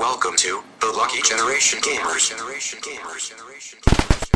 Welcome to the Lucky Generation Gamers. Generation Gamers. Generation Gamers.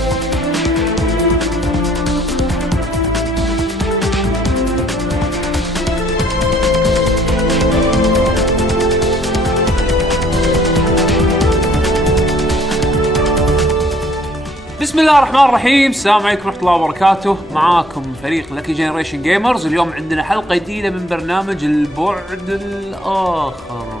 الله الرحمن الرحيم. السلام عليكم ورحمة الله وبركاته. معاكم فريق لكي Generation Gamers اليوم عندنا حلقة جديدة من برنامج البعد الآخر.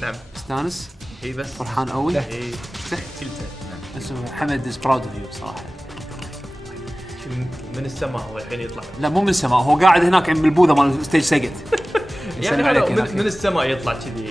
نعم. استانس. اي بس. فرحان قوي اي كلته اسمه حمد از proud of you صراحة. من السماء هو الحين يطلع؟ لا مو من السماء. هو قاعد هناك عند بال booth مال stage سقط يعني من. من السماء يطلع كذي.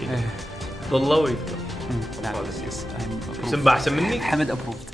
ظله لا، سمبا أحسن مني؟ حمد approved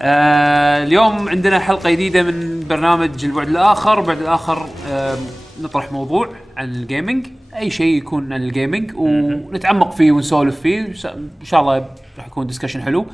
آه اليوم عندنا حلقة جديدة من برنامج البعد الآخر. البعد الآخر آه نطرح موضوع عن ال gaming أي شيء يكون عن ال gaming ونتعمق فيه ونسولف فيه. إن شاء الله راح يكون discussion حلو.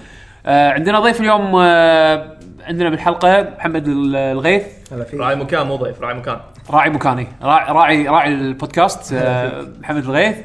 آه عندنا ضيف اليوم آه عندنا بالحلقة محمد ال- الغيث. هلا في راعي مكان مو ضيف راعي مكان. راعي مكاني راعي راعي, راعي البودكاست آه محمد الغيث.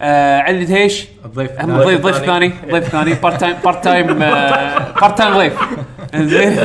آه علي دهيش. الضيف هم ضيف ضيف ثاني ضيف ثاني part time part time part time ضيف. انزين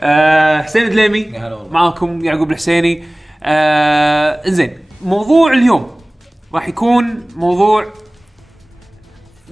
آه، حسين الدليمي. معاكم يعقوب الحسيني. انزين موضوع اليوم راح يكون موضوع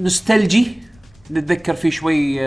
nostalgic. نتذكر فيه شوي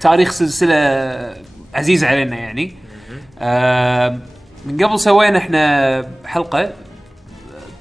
تاريخ سلسلة عزيزة علينا يعني. آه، من قبل سوينا إحنا حلقة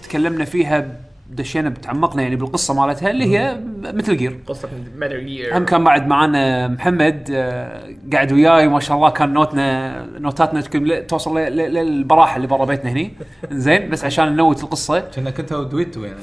تكلمنا فيها دشينا تعمقنا يعني بالقصة مالتها اللي هي مثل جير قصة ماتر جير هم كان بعد معانا محمد آه، قاعد وياي ما شاء الله كان نوتنا نوتاتنا توصل ل- ل- للبراحة اللي برا بيتنا هني. زين بس عشان ننوت القصة. كنا كنت ودويتو يعني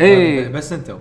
إيه. بس انتو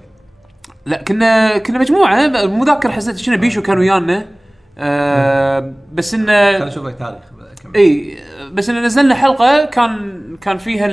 لا كنا كنا مجموعة. مو ذاكر حسيت شنو بيشو كان ويانا. آه بس إنه خلينا نشوف لك تاريخ. كم. إي بس إن نزلنا حلقة كان كان فيها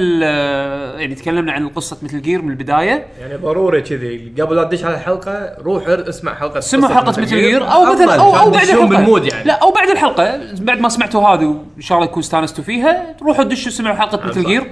يعني تكلمنا عن قصه Metal Gear من البداية. يعني ضروري كذي قبل لا تدش على الحلقة روح اسمع حلقة سمع حلقة Metal Gear أو مثلا أو كان بعد الحلقة. بالمود يعني. لا أو بعد الحلقة بعد ما سمعتوا هذه وإن شاء الله يكون استانستوا فيها روحوا دشوا سمعوا حلقة Metal Gear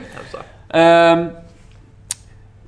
نعم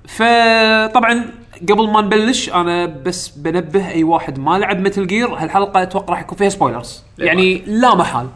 فطبعا قبل ما نبلش أنا بس بنبه أي واحد ما لعب Metal Gear هالحلقة أتوقع راح يكون فيها spoilers يعني لا محال.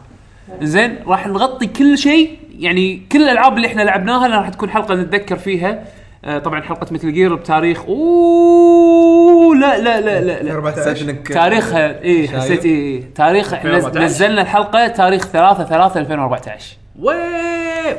زين راح نغطي كل شيء يعني كل الألعاب اللي إحنا لعبناها راح تكون حلقة نتذكر فيها. آه، طبعا حلقة Metal Gear بتاريخ. أوه لا لا لا لا, لا. 14 إنك تاريخها اي شايف؟ حسيت اي تاريخ إحنا 2014. نزلنا الحلقة تاريخ 3 3 2014 وي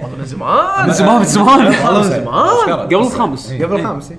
والله من زمان. من زمان من زمان. والله من زمان. قبل الخامس. قبل الخامس إيه.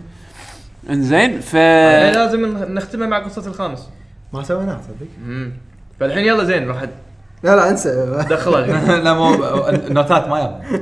إنزين ف لازم نختمها مع قصة الخامس. ما سويناه تصدق؟ امم فالحين يلا زين راح لا لا انسى. دخلها لا مو النوتات ما يبغى.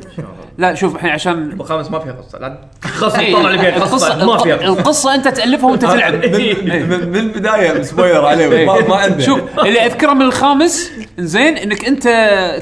لا شوف الحين عشان الخامس ما فيها قصة. لا خلاص إيه، طلع اللي فيها. قصه ما فيها. قصه القصة أنت تألفها وأنت تلعب. إيه. من من البداية سبويلر عليه ما ما عنده شوف اللي أذكره من الخامس إنزين إنك أنت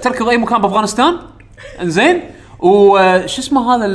تركض أي مكان بأفغانستان إنزين وش اسمه هذا؟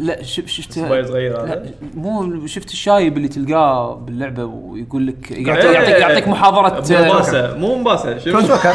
لا شف شفت صبايا صغير هذا مو شفت الشايب اللي تلقاه باللعبة ويقول لك يعطيك إيه. يعطيك, يعطيك محاضرة مومباسا مو مومباسا شنو؟ توكر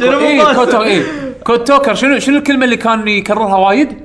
شنو مومباسا توكر اي كود توكر شنو شنو الكلمة اللي كان يكررها وايد؟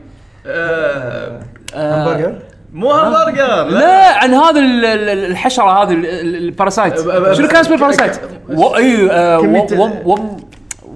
آه، همبرجر. مو همبرجر لا. عن هذا ال- ال- الحشرة هذه ال- ال- الباراسايت شنو كان اسم الباراسايت؟ اي آه،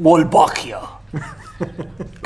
والباكيا إيه،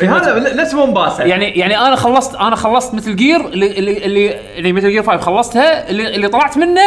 هذا لا لا اسمه مومباسا يعني يعني أنا خلصت أنا خلصت مثل جير اللي اللي اللي يعني مثل جير 5 خلصتها اللي اللي طلعت منه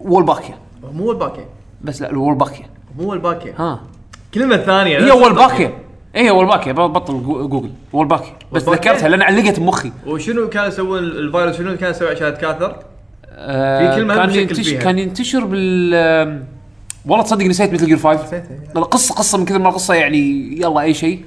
والباكيا مو الباكي بس لا الولباكيا مو الباكي ها. كلمة ثانية هي والباكيا هي والباكيا بطل جو- جوجل. والباكيا بس والباكيا؟ ذكرتها لأن علقت بمخي وشنو كان يسوون الفيروس؟ شنو كان يسوي عشان يتكاثر؟ آه، في كلمة كان ينتشر. كان ينتشر بال والله تصدق نسيت مثل جير 5 نسيتها. القصة قصه من كثر ما القصة يعني يلا أي شيء.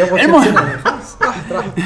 قبل المهم. خلاص راحت راحت.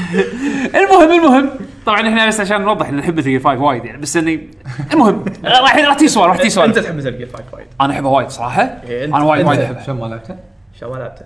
المهم المهم. طبعا إحنا بس عشان نوضح ان نحب مثل 5 وايد يعني بس اني المهم. راح راح تجي سؤال راح تجي أنت سؤال تحب مثل 5 وايد. أنا احبها وايد صراحة. إيه، أنا وايد وايد احبها شلون ما لعبته؟ شو ما لعبته.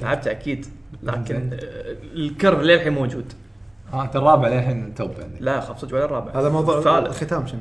لعبته أكيد لكن آه، الكر للحين موجود. آه أنت الرابع للحين top لا خاف صدق ولا الرابع. هذا موضوع الختام شنو؟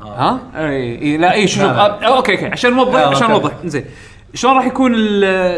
ها؟ اي اي لا اي شوف. آه، okay okay عشان نوضح عشان. نوضح. زين. شلون راح يكون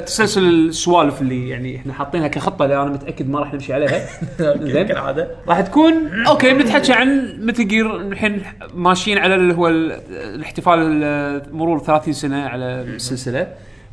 تسلسل السوالف اللي يعني إحنا حاطينها كخطة اللي أنا متأكد ما راح نمشي عليها. زين. كالعادة. راح تكون okay بنتحكي عن Metal Gear الحين ماشيين على اللي هو ال- الاحتفال ال- مرور 30 سنة على السلسلة.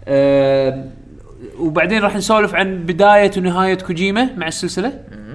آه، وبعدين راح نسولف عن بداية ونهاية كوجيما مع السلسلة.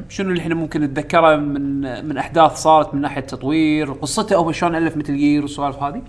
شنو اللي إحنا ممكن نتذكره من من أحداث صارت من ناحية تطوير قصته هو شلون ألف Metal Gear والسوالف هذه.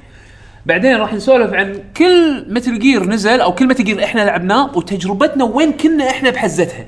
بعدين راح نسولف عن كل Metal Gear نزل أو كل Metal Gear إحنا لعبناه وتجربتنا وين كنا إحنا بحزتها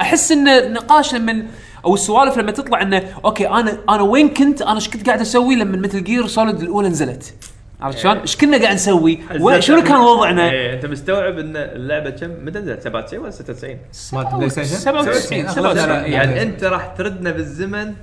أحس إن النقاش لما أو السوالف لما تطلع إنه okay أنا أنا وين كنت أنا إيش كنت قاعد أسوي لما Metal Gear Solid الأولى نزلت عرفت شلون؟ إيش كنا قاعد نسوي؟ شنو كان وضعنا؟ إيه، أنت مستوعب إن اللعبة كم متى نزلت 97 ولا 96 مالت PlayStation؟ 97 أغلب 97 لا، لا، يعني. أنت راح تردنا بالزمن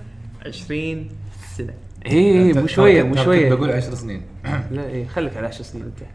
20 سنة اي إيه، مو شوية مو ترى شوية. كنت بقول 10 سنين. لا اي خليك على 10 سنين أنت.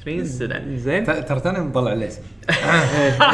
20 سنة. زين. ترى توني مطلع الاسم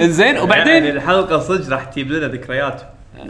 انزين يعني وبعدين؟ الحلقة صدق راح تجيب لنا ذكريات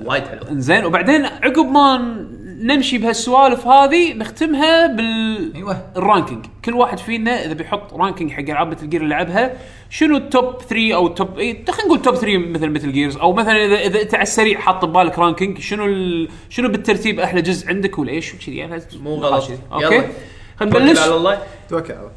وايد حلوة. انزين وبعدين عقب ما نمشي بهالسوالف هذه نختمها بال أيوه. ال ranking. كل واحد فينا إذا بيحط ranking حق ألعاب Metal Gear اللي لعبها شنو ال top 3 أو ال top اي خلينا نقول top 3 مثل Metal Gears أو مثلا اذا إذا أنت على السريع حاط ببالك ranking شنو ال... شنو بالترتيب أحلى جزء عندك وليش وكذي يعني مو غلط. okay. خلينا توكل نبلش. على الله. توكل على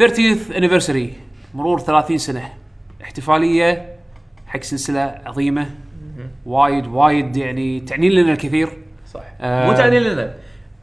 الله. 30th anniversary. مرور 30 سنة. احتفالية حق سلسلة عظيمة. وايد وايد يعني تعني لنا الكثير. صح آه. مو تعني لنا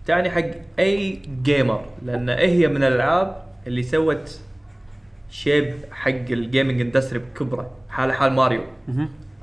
تعني حق أي gamer لأن هي من الألعاب اللي سوت shape حق ال gaming industry بكبره حال حال ماريو.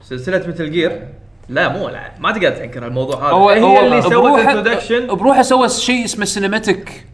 سلسلة Metal Gear لا مو لا ما تقدر تنكر الموضوع هذا. هو هي هو اللي سوت introduction بروحه سوى شيء اسمه cinematic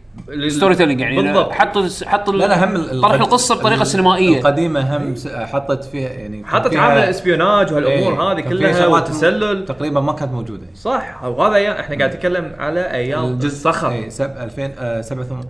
storytelling يعني بالضبط. حط حط ال- لا لا هم ال- طرح القصة بطريقة سينمائية. القديمة هم س- حطت فيها يعني حطت فيها- عاملة إسبيوناج وهالأمور إيه، هذه كان فيها كلها شغلات وتسلل. تقريبا ما كانت موجودة. صح وهذا إحنا قاعد نتكلم على أيام الجزء صخر اي 2087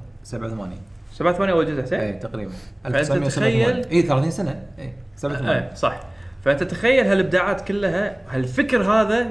87 أول جزء حسين اي تقريبا. فأنت 1987 تخيل- اي 30 سنة. اي 87 إيه صح. فأنت تخيل هالإبداعات كلها هالفكر هذا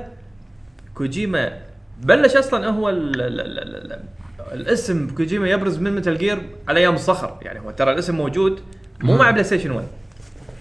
كوجيما بلش أصلا هو ال ال ال ال ال الاسم كوجيما يبرز من Metal Gear على أيام الصخر. يعني هو ترى الاسم موجود مو مع PlayStation 1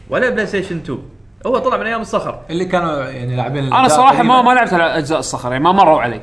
ولا PlayStation 2 هو طلع من أيام الصخر. اللي كانوا يعني لاعبين أنا صراحة ما. ما لعبت على أجزاء الصخر يعني ما مروا علي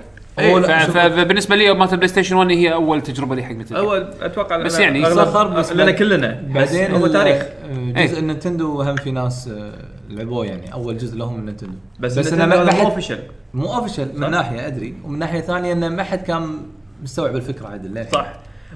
شوف- فبالنسبه لي مالت ال PlayStation 1 هي أول تجربة لي حق Metal Gear. أول أتوقع بس يعني الصخر بس لنا كلنا. بعدين هو تاريخ. آه، إيه. جزء ال Nintendo هم في ناس آه، لعبوه يعني. أول جزء لهم ال Nintendo بس, بس أنا أنا ما مو حد official مو official من ناحية أدري. ومن ناحية ثانية إنه ما حد كان مستوعب الفكرة عدل للحين. صح.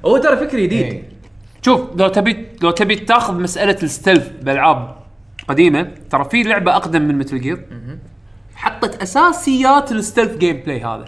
هو ترى فكر جديد. إيه. شوف لو تبي لو تبي تاخذ مسألة ال stealth بالألعاب قديمة ترى في لعبة أقدم من Metal Gear حطت أساسيات ال stealth gameplay هذا.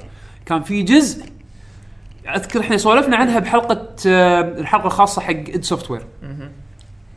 كان في جزء أذكر إحنا سولفنا عنها بحلقة آه، الحلقة الخاصة حق id Software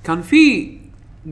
كان في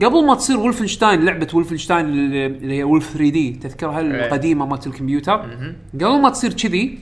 قبل ما تصير Wolfenstein لعبة Wolfenstein اللي اللي هي Wolf 3D تذكرها القديمة مالت الكمبيوتر. قبل ما تصير كذي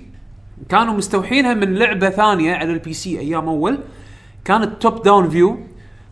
كانوا مستوحينها من لعبة ثانية على ال PC أيام أول. كانت top-down view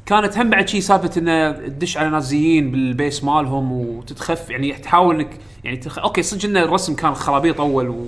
كانت هم بعد شيء سالفة إنه تدش على نازيين بال base مالهم وتتخف يعني تحاول انك يعني تخ... أوكي صدق ان الرسم كان خرابيط أول و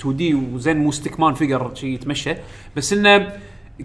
2D وزين مو stickman figure شيء يتمشى. بس إنه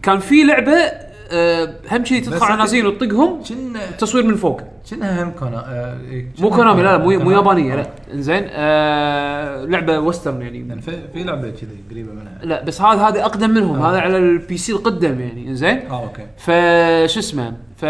كان في لعبة هم شيء تدخل على نازيين وتطقهم كنا تصوير من فوق. كنا هم كونا آه، إيه، مو كنا Konami لا لا مو, مو. يابانية آه. لا إنزين آه لعبة western يعني. يعني في في لعبة كذي قريبة منها. لا بس هذا هذا أقدم منهم. هذا على ال PC القدم يعني زين آه أوكي. فش اسمه ف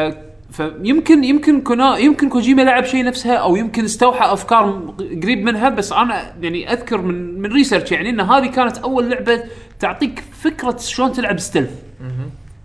فيمكن يمكن كنا يمكن كوجيما لعب شيء نفسها أو يمكن استوحى أفكار قريب منها بس أنا يعني أذكر من من research يعني إن هذه كانت أول لعبة تعطيك فكرة شلون تلعب stealth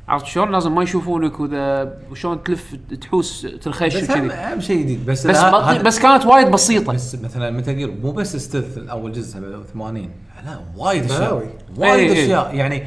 عرفت شلون؟ لازم ما يشوفونك وذا وشلون تلف تحوس تنخش بس وكذي. أهم شيء جديد. بس بس بس كانت وايد بسيطة. بس مثلا Metal Gear مو بس stealth الأول جزء 87 لا وايد أشياء. وايد إيه، إيه. أشياء. يعني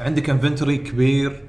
عندك inventory كبير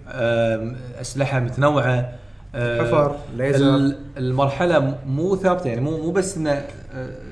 أسلحة متنوعة حفر، ليزر. ال- المرحلة مو ثابتة. يعني مو مو بس إنه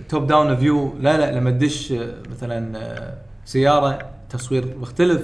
top-down view لا لا لما تدش آه، مثلا آه، سيارة تصوير مختلف.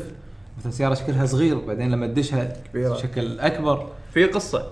مثلا سيارة شكلها صغير بعدين لما تدشها كبيرة. شكل أكبر. في قصة.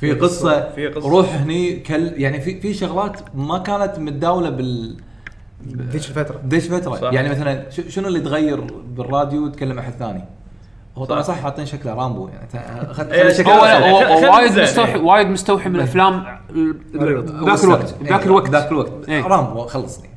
في قصة. في قصة. روح هني كل يعني في في شغلات ما كانت متداولة بال ذيك الفترة. ذيك فتره صح. يعني مثلا ش- شنو اللي تغير بالراديو تكلم أحد ثاني؟ هو طبعا صح. حاطين شكله رامبو يعني. أخذت إيه، شكله هو خل- خل- خل- وايد. مستوحي وايد مستوحي من الافلام ال- ال- ذاك الوقت. ذاك إيه، الوقت. ذاك الوقت. إيه. رامبو خلصني.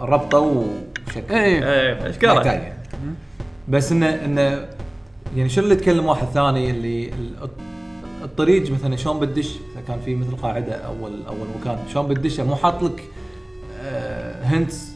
ربطه وشكل إيه. إيه. اشكره محتاج يعني. بس انه إنه يعني شنو اللي تكلم واحد ثاني اللي ال- الطريق مثلا شلون بتدش؟ إذا كان في مثل قاعدة اول أول مكان شلون بتدشه؟ مو حاط لك hints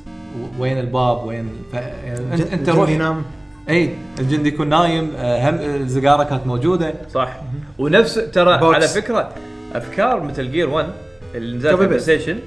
وين الباب وين ف... يعني انت أنت روح. ينام. إي الجندي يكون نايم آه، هم الزقاره كانت موجودة. صح. ونفس ترى box. على فكرة أفكار Metal Gear 1 اللي نزل في copy ال Play paste. Station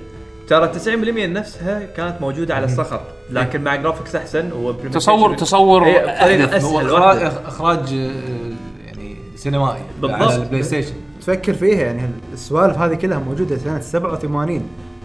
ترى 90% نفسها كانت موجودة على الصخر لكن مع graphics أحسن و تصور تصور إيه، احدث هو أخراج آه، يعني سينمائي بالضبط. على ال PlayStation تفكر فيها يعني السوالف هذه كلها موجودة سنة 87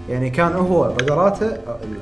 يعني كان هو بقراته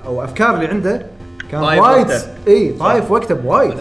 أو أفكار اللي عنده كان طايف وايد وقته. إي طايف وقته بوايد.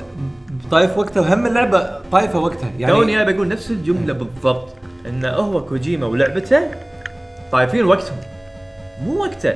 طايف وقتها هم اللعبة طايفة وقتها يعني توني أنا بقول نفس الجملة بالضبط انه هو كوجيما ولعبته طايفين وقتهم. مو وقته.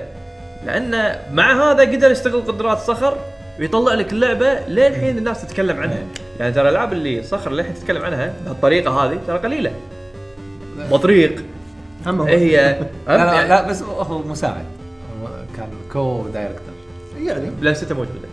لأنه مع هذا قدر يستغل قدرات صخر ويطلع لك اللعبة للحين الناس تتكلم عنها. يعني ترى الألعاب اللي صخر للحين تتكلم عنها بهالطريقة هذه ترى قليلة. بطريق هم هو. هي لا, لا, لا بس هو مساعد. هو كان co-director يعني. لمسته موجودة.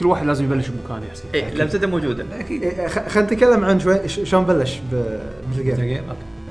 كل واحد لازم يبلش بمكان يا حسين اي لمسته موجودة. أكيد. إيه، خ- خلينا نتكلم عن شوي ش- شلون بلش ب Metal Gear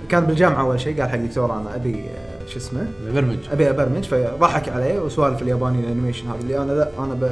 كان بالجامعة أول شيء قال حق دكتور أنا أبي آه، شو اسمه؟ برمج. أبي أبرمج. فضحك عليه وسوالف الياباني ال animation هذه اللي أنا لا أنا ب...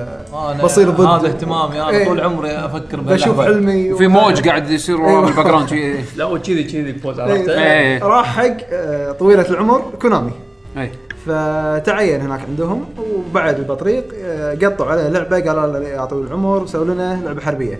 أنا بصير ضد. هذا اهتمامي أنا إيه. طول عمري أفكر بشوف وفي و- موج قاعد يصير ورا أيوة. بال background لا وكذي كذي إيه، عرفته إيه. راح حق آه، طويلة العمر Konami. إي. فتعين هناك عندهم وبعد البطريق آه، قطوا عليه لعبة قالوا له يا طويل العمر سووا لنا لعبة حربية.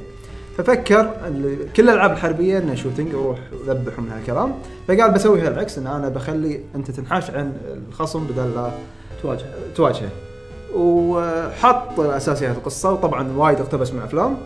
ففكر كل الألعاب الحربية إنه shooting وروح ذبح من هالكلام. فقال بسويها العكس إن أنا بخلي أنت تنحاش عن الخصم بدل لا تواجه تواجهه. وحط أساسيات القصة وطبعا وايد اقتبس من افلام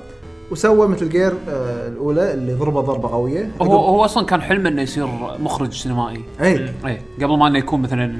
وسوى Metal Gear آه، الأولى اللي ضربة ضربة قوية. هو هو أصلا كان حلمه إنه يصير مخرج سينمائي. اي اي قبل ما إنه يكون مثلا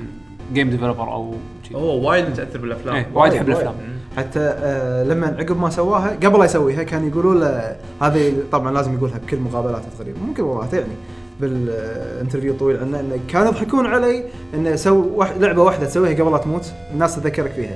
game developer أو. هو وايد متأثر بالأفلام. اي وايد يحب الأفلام. حتى آه لما عقب ما سواها قبل لا يسويها كان يقولوا له هذه طبعا لازم يقولها بكل مقابلاته تقريبا مو كل مقابلاته يعني بال interview الطويل عنه إنه كانوا يضحكون علي إنه واحد لعبة واحدة تسويها قبل لا تموت الناس تذكرك فيها.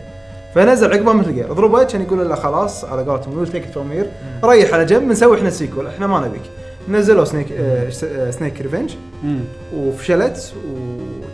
فنزل عقبها Metal Gear ضربه كان يقول له خلاص على قولتهم we'll take from here ريح على جنب بنسوي إحنا ال sequel إحنا ما نبيك. نزلوا Snake آه آه Snake's Revenge مم. وفشلت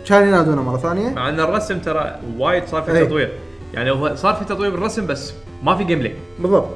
وكان ينادونه مرة ثانية. مع إن الرسم ترى وايد صار فيه إيه. تطوير. يعني هو صار في تطوير بالرسم بس ما في gameplay بالضبط.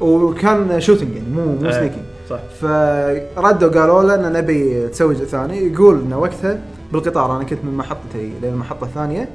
وكان shooting يعني مو مو إيه. sneaking صح. فردوا قالوا له ان نبي تسوي جزء ثاني. يقول إنه وقتها بالقطار أنا كنت من محطتي للمحطه الثانية.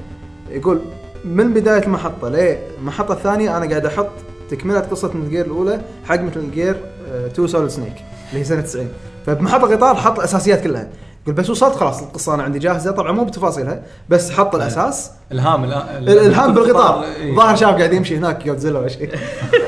يقول من بداية المحطة للمحطه الثانية أنا قاعد أحط تكملة قصة Metal Gear الأولى حق Metal Gear 2 Solid Snake اللي هي سنة 90 فبمحطة القطار حط الأساسيات كلها. يقول بس وصلت خلاص القصة أنا عندي جاهزة. طبعا مو بتفاصيلها بس حط الأساس. الهام الالهام بالقطار إيه. ظاهر شاب قاعد يمشي هناك جودزيلا ولا شيء.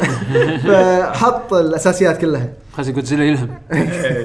فحط الأساسيات كلها. خزي جودزيلا يلهم.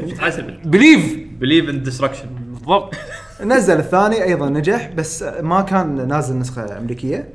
يتحسب بليف بليف ان ديستركشن بالضبط. نزل الثاني أيضا نجح بس ما كان نازل نسخة أمريكية.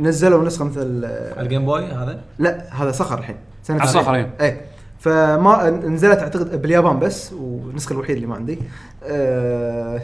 نزلوا نسخة مثل ال Game Boy هذا؟ لا هذا صخر الحين. سنة على الصخر، إيه. اي فما نزلت أعتقد باليابان بس والنسخة الوحيدة اللي ما عندي. آه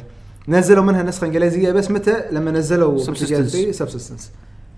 نزلوا منها نسخة إنجليزية بس متى؟ لما نزلوا. Subsistence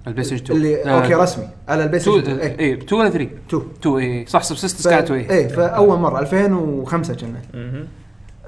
ال PlayStation 2 اللي آه، أوكي رسمي. على ال Play 2 Station. اي اي 2 ولا 3 2 2 اي صح Subsistence ف- كانت 2 اي اي فأول مرة 2005 كنا.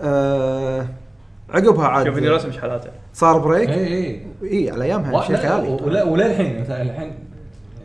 آه عقبها عاد شوف رسم شحالاته صار بريك. اي اي اي على أيامها شيء خيالي. ولا وللحين مثلا الحين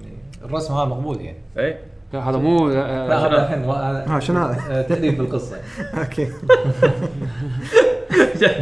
يعني الرسم هذا مقبول يعني. اي لا، هذا مو لا آه، هذا الحين ها، شنو هذا؟ آه، تحديث بالقصة. أوكي.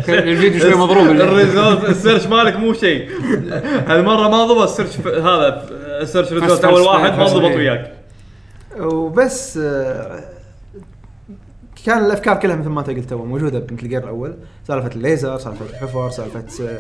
الفيديو شوي مضروب ال result ال search مالك مو شيء. هالمره ما ضبط ال search هذا ال search result first أول واحد ما ضبط إيه. وياك. وبس آه، كان الأفكار كلها مثل ما أنت قلت تو موجودة ب Metal Gear الأول. سالفة الليزر سالفة الحفر سالفة آه،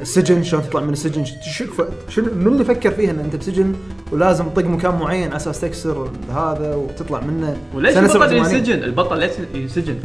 السجن شلون تطلع من السجن ش- شو شنو من اللي فكر فيها إن أنت بسجن ولازم تطق مكان معين على أساس تكسر هذا وتطلع منه وليش البطل 87. ينسجن؟ البطل ليش ينسجن؟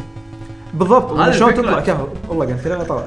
بالضبط شلون. تطلع كهو والله قلت لي طلع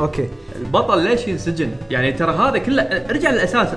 أوكي البطل ليش ينسجن؟ يعني ترى هذا كله ارجع للأساس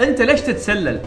أنت ليش تتسلل؟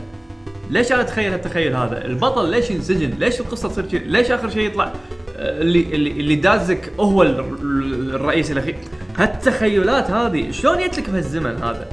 ليش أنا اتخيل التخيل هذا؟ البطل ليش ينسجن؟ ليش القصة تصير كذي؟ ليش آخر شيء يطلع اللي اللي اللي دازك هو ال- ال- الرئيس الأخير؟ هالتخيلات هذه شلون جت لك بهالزمن هذا؟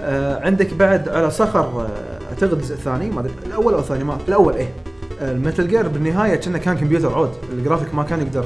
آه عندك بعد على صخر آه أعتقد الجزء الثاني ما أدري الأول أو الثاني ما الأول إيه. آه، ال Metal Gear بالنهاية كأنه كان كمبيوتر عود الجرافيك ما كان يقدر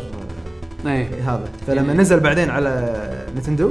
آه، إيه. هذا. فلما نزل بعدين على Nintendo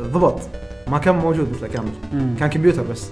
ضبط. ما كان موجود مثله كامل. مم. كان كمبيوتر بس.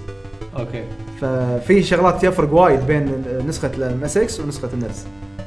أوكي. ففي شغلات يفرق وايد بين نسخة ال MSX ونسخة ال NES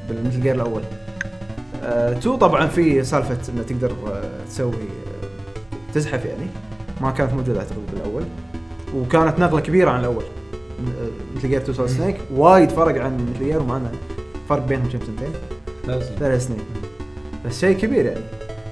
بال Metal Gear الأول. آه، تو طبعا في سالفة إنه تقدر آه، تسوي آه، تزحف يعني. ما كانت موجودة أعتقد بالأول. وكانت نقلة كبيرة عن الأول. Metal Gear 2 Solid Snake وايد فرق عن Metal Gear ومعنا فرق بينهم كم سنتين. ثلاث سنين. بس شيء كبير يعني.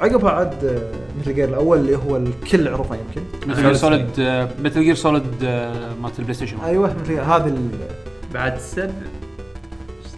عقبها عاد آه، Metal Gear الأول اللي هو الكل عرفه يمكن. Metal Gear Solid Metal Gear Solid مالت ال PlayStation. أيوه مثل هذه ال- بعد سبع.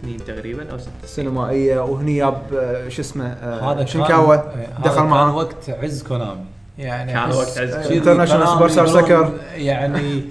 سنين تقريبا أو ست السينمائيه وهني جاب آه، شو اسمه آه، هذا شينكاوا دخل هذا كان معاه وقت عز كونامي. يعني كان وقت عز كونامي. Superstar يقولون Soccer. يعني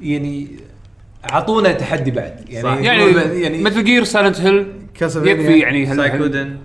يعني أعطونا تحدي بعد. صح. يعني يعني يعني مثل جير سايلنت هيل كاسلفينيا. يكفي يعني Suikoden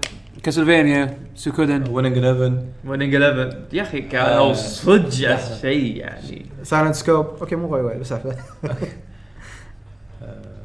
Castlevania Suikoden Winning 11 Winning 11 يا أخي كانوا آه. صدق. شيء يعني. Silent Scope أوكي مو وايد وايد بس عفوا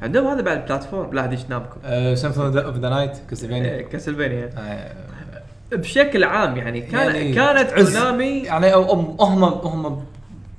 عندهم هذا بعد platform لا هذيش نامكو Symphony of the Night Castlevania Castlevania آه، بشكل عام يعني كان يعني كانت. كونامي يعني أو- أم- هم هم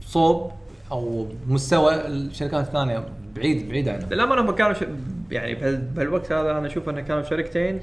صوب أو مستوى الشركات الثانية بعيد بعيد عنهم. للامانه هم كانوا ش... يعني بهال- بهالوقت هذا أنا أشوف أنه كانوا شركتين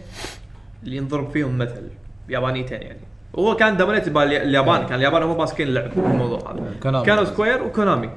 اللي ينضرب فيهم مثل يابانيتين يعني. وهو كان dominate باليابان كان اليابان هم ماسكين اللعب في الموضوع هذا. كانوا سكوير وكونامي.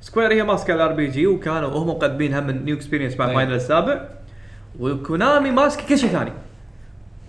سكوير هي ماسكة ال RPG وكانوا هم مقدمين هم new experience مع. Final السابع. وكونامي ماسكة كل شيء ثاني.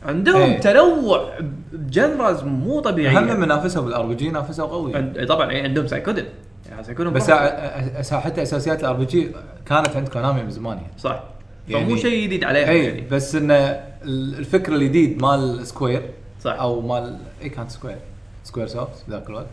عندهم أي. تنوع ب genres مو طبيعي هم منافسه بال RPG نافسوا قوي. عند... طبعا إيه، عندهم Suikoden يعني Suikoden بس. أ- حتى أساسيات ال RPG كانت عند كونامي من زمان يعني. صح. يعني- فمو شيء جديد عليها اي يعني. بس انه ال- الفكر الجديد مال سكوير صح. أو مال اي كانت سكوير Squaresoft ذاك الوقت.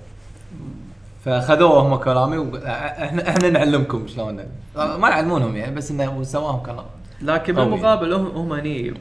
فخذوه هم كونامي وإحنا إحنا نعلمكم شلون ما يعلمونهم يعني بس إنه سواهم كونامي لكن. بالمقابل هم هم هني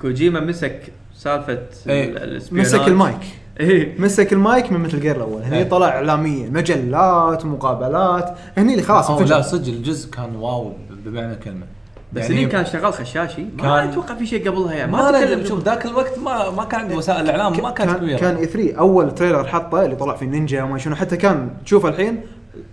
كوجيما مسك سالفة. ال- ال espionage. مسك المايك إيه مسك المايك من Metal Gear الأول هني إيه. طلع اعلاميا مجلات مقابلات هني اللي خلاص. لا صدق الجزء كان wow بمعنى الكلمة بس يعني كان شغال خشاشي. ما كان- أتوقع في شيء قبلها يعني. ما ما تكلم شوف ذاك الوقت ما ما كان عندي وسائل الاعلام ما كانت كان كبيرة. كان E3 أول trailer حطه اللي طلع فيه نينجا وما شنو حتى كان تشوفه الحين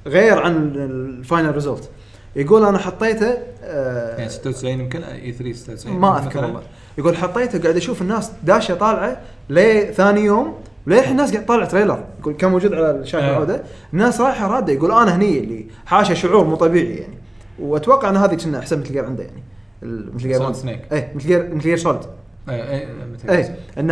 غير عن ال final result. يقول أنا حطيته آه يعني 96 يمكن E3 96 ما اذكر. والله. يقول حطيته قاعد أشوف الناس داشة طالعة ليه ثاني يوم للحين الناس قاعد تطالع trailer. يقول كان موجود على الشاشة إيه. العودة. الناس رايحة رادة. يقول أنا هني اللي حاشة شعور مو طبيعي يعني. وأتوقع أن هذه كنا أحسن Metal Gear عنده يعني. Metal Gear Solid 1. Snake. إيه Metal Gear Metal Gear Solid اي اي إن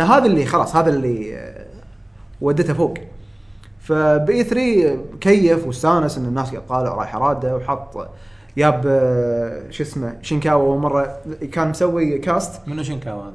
هذا اللي خلاص هذا اللي آه، ودته فوق. فباي 3 كيف واستانس إن الناس قاعد طالع رايحه راده وحط ياب آه، شو اسمه شينكاوا مرة كان مسوي كاست منو شنكاوا هذا؟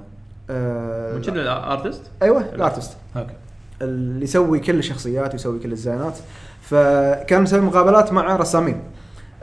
آه، من الأرتست؟ أيوه الأرتست. أوكي. اللي يسوي كل الشخصيات ويسوي كل الديزاينات فكان مسوي مقابلات مع رسامين.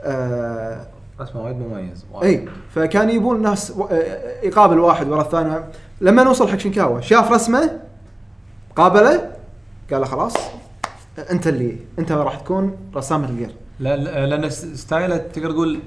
آه رسمه وايد مميز وايد. اي فكان يبون الناس و- آه، يقابل واحد ورا الثاني لما نوصل حق شينكاوا شاف رسمه قابله قال له خلاص أنت اللي أنت راح تكون رسام Metal Gear لا لا- لأن style ه تقدر تقول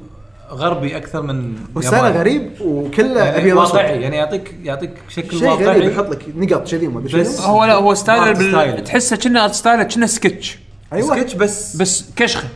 غربي أكثر من و style ه. غريب وكله يعني ابيض واقعي يعني يعطيك يعطيك شكل شيء غريب واقعي يحط لك نقط كذي ما أدري بس- هو لا هو style art بال... style. تحسه كنه art style كنه sketch أيوه سكتش بس بس كشخة.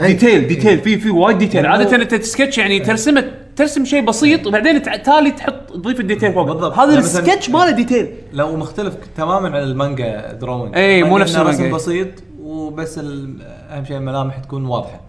detail detail في في وايد detail يعني عادة هو- إنت تسكتش يعني ترسمه ترسم شيء بسيط وبعدين تع- تالي تحط تضيف ال detail فوق. بالضبط. هذا يعني مثلاً- السكتش ماله detail لو مختلف تماما عن المانجا drawing إي، مو المانجا نفس المانجا. رسم بسيط وبس ال- أهم شيء الملامح تكون واضحة.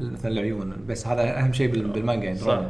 مثلا العيون بس هذا أهم شيء بال- بالمانجا يعني drawing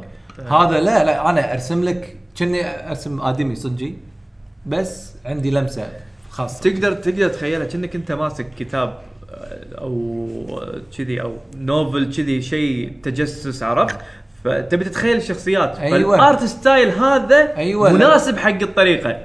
هذا لا لا أنا أرسم لك كني أرسم آدمي صجي بس عندي لمسة خاصة. تقدر تقدر تخيلها كأنك أنت ماسك كتاب أو كذي أو novel كذي شيء تجسد عرفت فتبي تتخيل الشخصيات أيوة. فال art style هذا أيوة. مناسب حق الطريقة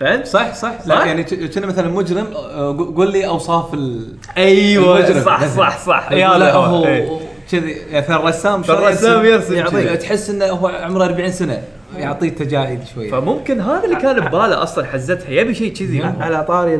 فهمت؟ صح صح لا يعني ك- كنه مثلا مجرم آه، ق- قول لي أوصاف ال أيوه المجرم. صح. صح صح اي لا هو إيه. كذي يعني مثلا الرسام شلون فالرسام يرسم يعطيك. تحس إنه هو عمره 40 سنة يعطيك تجاعيد شوية فممكن هذا اللي كان بباله أصلا حزتها يبي شيء كذي. على طاري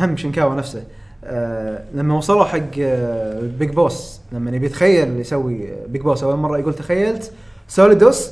هم شنكاوا نفسه آه لما وصلوا حق آه Big Boss لما يبي يتخيل يسوي Big Boss أول مرة يقول تخيلت سوليدوس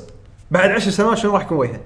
بعد عشر سنوات شنو راح يكون وجهه؟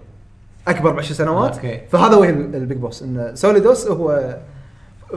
أكبر بعشر سنوات okay. فهذا وجه ال- ال Big Boss ان سوليدوس هو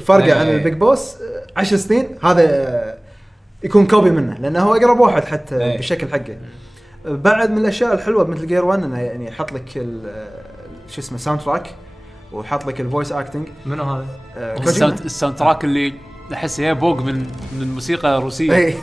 فرقه عن إيه. ال Big Boss آه، عشر سنين هذا آه، يكون copy منه لأنه هو أقرب واحد حتى إيه. بالشكل حقه بعد من الأشياء الحلوة Metal Gear 1 إنه يعني يحط لك شو اسمه soundtrack وحط لك ال voice acting منو هذا؟ الساوند الساوند تراك اللي أحس هي بوق من من موسيقى روسية. اي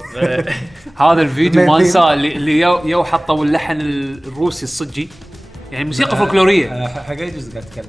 هذا الفيديو ما انساه اللي اللي يو, يو حطوا اللحن الروسي الصجي. يعني موسيقى فولكلورية. آه، حق اي جزء قاعد تتكلم.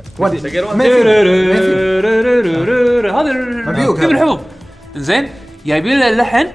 هذا هذا. الحبوب زين جايبين له اللحن.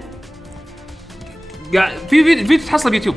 قاعد في فيديو فيديو تحصله بيوتيوب.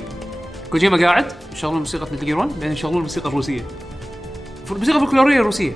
كوجيما قاعد. يشغلون موسيقى Metal Gear 1 بعدين يشغلون الموسيقى الروسية. الموسيقى الفولكلوريه الروسيه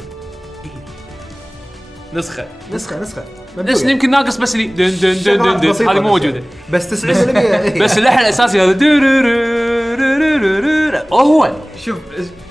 نسخة. نسخة نسخة. بس يمكن ناقص بس اللي دن دن دن دن دن. هذه مو. موجودة. بس 90% إيه. بس اللحن الأساسي هذا هو شوف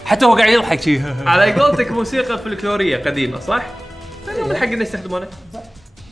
حتى هو قاعد يضحك شي. على قولتك موسيقى فلكلوريه قديمة صح؟ من حق إنه يستخدمونها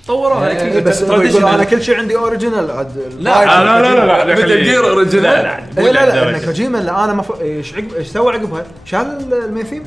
طوروها. إيه، أكيد بس هو يقول أنا traditional. كل شيء عندي original عاد لا لا لا لا لا Metal Gear original لا لا إيه لا لا إن كوجيما اللي أنا مف... إيش عقب إيش سوى عقبها؟ شال ال main theme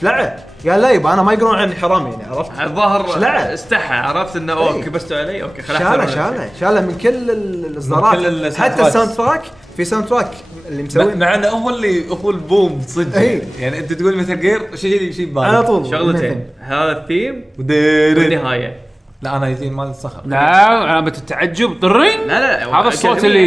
شلعه. قال لا يبا أنا ما يقولون عني حرامي يعني عرفت؟ الظاهر شلعه. استحى عرفت إنه اوه إيه. كبستوا علي okay خلاص. شاله شاله شاله من كل ال- الاصدارات حتى. ال soundtrack في soundtrack اللي مسوي مع إنه هو اللي هو البوم صدق. إيه. يعني أنت تقول Metal Gear شيء شيء ببالك على طول. شغلتين. هذا الثيم. وديري. والنهاية. لا أنا يجيني مال الصخر لا علامة التعجب طرين لا لا لا هذا الصوت اللي.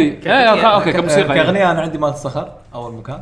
إيه، okay كموسيقى كأغنية أنا عندي مال الصخر أول مكان.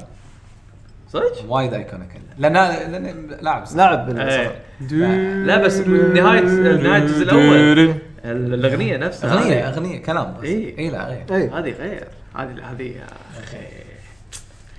صدق؟ وايد iconic لأن لأن لاعب. لاعب بالصخر. إيه. لا بس نهايه نهاية الجزء الأول. الأغنية نفسها. أغنية. أغنية كلام بس. إيه. اي لا غير. اي هذه غير. هذه هذه يا أخي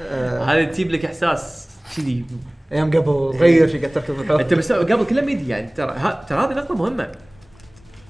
آه، هذه تجيب لك إحساس كذي. أيام قبل غير شي قاعد تركض. أنت بس قبل كله MIDI يعني ترى ها- ترى هذه نقطه مهمة.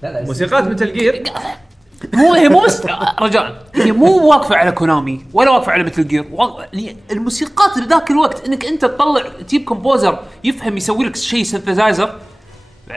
لا لا موسيقات Metal Gear مو هي مو بس رجاء هي مو واقفة على كونامي ولا واقفة على Metal Gear يعني الموسيقات اللي ذاك الوقت إنك أنت تطلع تجيب composer يفهم يسوي لك شيء synthesizer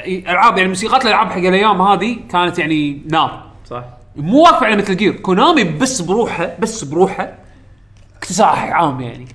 ألعاب يعني موسيقات الألعاب حق الأيام هذه كانت يعني نار. صح. مو واقفة على Metal Gear كونامي بس بروحها بس بروحها اكتساح عام يعني.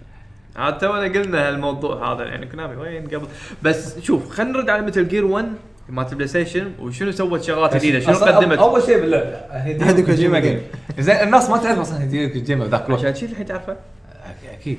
عاد تونا قلنا هالموضوع هذا يعني كونامي وين قبل؟ بس شوف خلينا نرد على Metal Gear 1 مالت البلاي ستيشن وشنو سوت شغلات جديدة؟ شنو أصلاً قدمت؟ أول شيء باللعبه هيديو كوجيما game. game زين الناس ما تعرف أصلا هيديو كوجيما ذاك الوقت. عشان شي الحين تعرفه؟ أكيد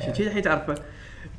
عشان شي الحين تعرفه.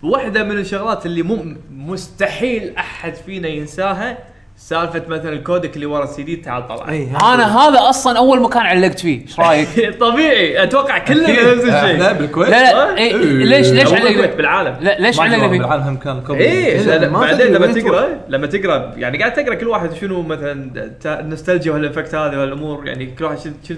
واحدة من الشغلات اللي مو مستحيل أحد فينا ينساها سالفة مثلا ال codec اللي ورا السي دي تعال طلع. إي أنا هذا أصلا أول مكان علقت فيه إيش رأيك؟ طبيعي أتوقع كلنا نفس الشيء. بالكويت. لا لا إيه ليش ليش علقنا بالعالم. لا ليش فيه؟ بالعالم هم كان copy ما بعدين لما تقرأ لما تقرأ يعني قاعد تقرأ كل واحد شنو مثلا تا- النوستالجيا وال effect هذه والامور يعني كل واحد شنو شنو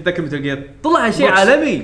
يتذكر Metal Gear طلع شيء. عالمي.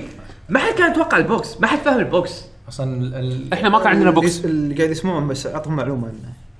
ما حد كان يتوقع ال box ما حد فاهم ال box. أصلا ال- ال- إحنا ما كان عندنا box. اللي قاعد يسمعون بس أعطهم معلومة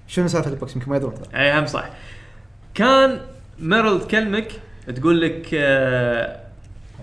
شنو سالفة ال box يمكن ما يدرون. إي هم صح. كان ميرل تكلمك تقول لك آه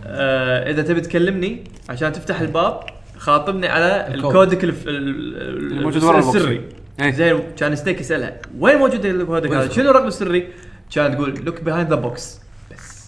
آه إذا تبي تكلمني عشان تفتح الباب خاطبني على الكود. ال codec الف- ال- ال- الموجود ورا ال box. السري إيه. زين كان Snake يسألها وين موجود ال codec هذا؟ شنو الرقم السري؟ كان تقول look behind the box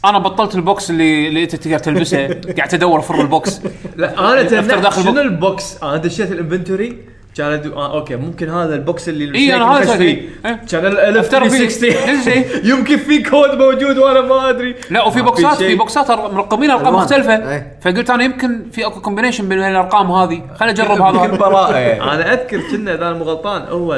أنا بطلت ال box اللي اللي أنت تقدر تلبسه قاعد أدور فرن ال box لا أنا تنحت داخل شنو. ال box؟ أنا دشيت ال inventory كان أدو... آه okay ممكن هذا ال box اللي أنا ال Snake هذا. فيه. إيه. كان ال أفتر فيه. 360 يمكن في كود موجود وأنا ما أدري لا وفي ما بوكسات. في بوكسات مرقمين أرقام. مختلفة إيه. فقلت أنا يمكن في أكو combination بين الأرقام هذه خليني أجرب هذا براءة يعني أنا أذكر كنا إذا أنا مو غلطان هو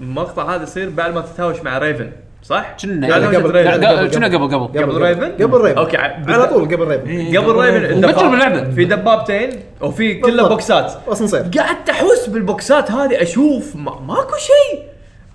المقطع هذا يصير بعد ما تتهاوش مع Raven صح؟ كنا قبل- قبل لا قبل- لا، قبل- كنا قبل قبل قبل Raven؟ قبل Raven okay على طول قبل Raven قبل Raven وبكر الدباب- باللعبة. في دبابتين وفي كله. بوكسات اسانسير قعدت أحوس بالبوكسات هذه أشوف ما ماكو شيء.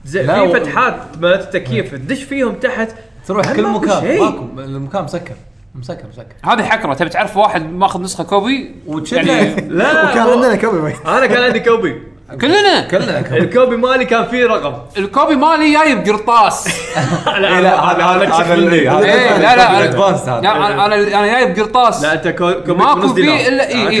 زي لا، في فتحات مالت التكييف تدش فيهم تحت. تروح كل مكان. ماكو المكان مسكر. مسكر مسكر. هذه حكرة. تبي تعرف واحد ماخذ نسخة copy؟ يعني لا وكان عندنا copy. أنا كان عندي copy. كلنا. كلنا. ال copy مالي كان فيه رقم. ال copy مالي جايب قرطاس. لا لا هذا هذا إيه، لا لا هذا أنا أنا أنا جايب قرطاس. لا أنت co- copy ماكو بنص دينار. فيه الا اي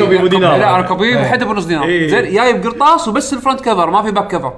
copy دينار. لا أنا copy إيه. بحد بنص دينار. إيه. زين جايب قرطاس وبس ال front cover ما في back cover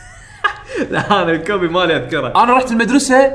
لا أنا ال copy مالي أذكره. أنا رحت المدرسة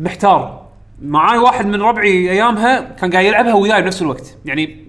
محتار. معاي واحد من ربعي أيامها كان قاعد يلعبها وياي بنفس الوقت. يعني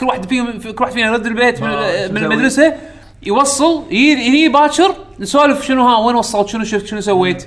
كل واحد فيهم كل واحد فينا يرد البيت من, آه، من؟ المدرسة يوصل يجي يجي باكر نسولف شنو ها وين وصلت شنو شفت شنو سويت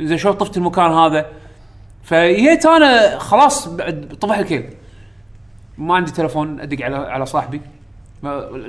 زين شلون طفت المكان هذا. فجيت أنا خلاص بعد طفح الكيل ما عندي تلفون أدق على على صاحبي.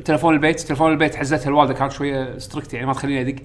تلفون البيت تلفون البيت حزتها الوالدة كانت شوية strict يعني ما تخليني أدق.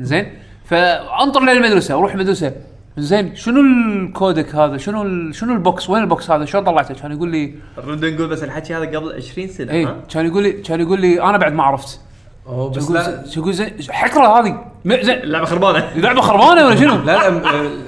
زين؟ فأنطر للمدرسة أروح المدرسة. زين شنو ال codec هذا؟ شنو ال- شنو ال box؟ وين ال box هذا؟ شلون طلعته؟ كان يقول لي نرد نقول بس الحكي هذا قبل 20 سنة اي ها؟ كان يقول لي كان يقول لي أنا بعد ما عرفت. أوه، بس شو لا. يقول- زين؟ حكرة هذه. اللعبه خربانة. لعبة خربانة ولا شنو؟ لا لا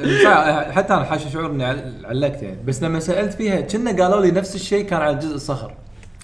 المساعة- حتى أنا حاشا شعور إني عل- علقت يعني. بس لما سألت فيها كنا قالوا لي نفس الشيء كان على جهاز الصخر.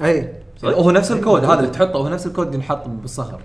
اي يعني هو نفس الكود هذا اللي تحطه هو نفس الكود اللي ينحط بالصخر.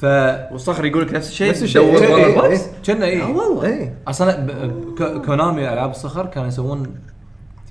ف والصخر يقول لك نفس الشيء. نفس الشيء. دور إيه، ورا. إيه، ال box كنا اي والله. اي أصلا ب- ب- ك- Konami ألعاب الصخر كانوا يسوون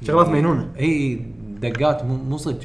شغلات مجنونة. اي دقات مو مو صدق.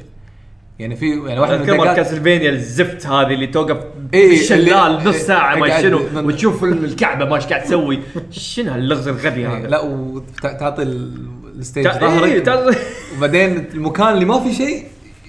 يعني في يعني واحد من الدقات Castlevania الزفت هذه اللي توقف إيه، في الشلال نص ساعة ما قاعد- شنو وتشوف الكعبة ما إيش قاعد تسوي. شنو هاللغز الغبي إيه، هذا؟ لا وتعطي ال- ال stage إيه، ظهرك. وبعدين المكان اللي ما في شيء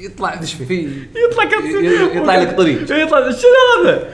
يطلع دش فيه. في يطلع. ي- يطلع لك طريق. يطلع شنو هذا؟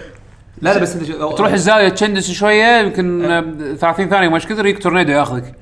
لا لا بس انت شو- تروح الزاوية تشندس شوية يمكن آه، 30 ثانية إيش كثر يجيك تورنيدو ياخذك.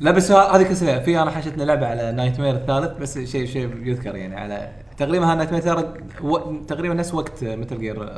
لا بس هذه Castlevania حاشتنا لعبة على Knightmare الثالث بس شيء شيء يذكر يعني على تقريبا Knightmare الثالث و... تقريبا نفس وقت Metal Gear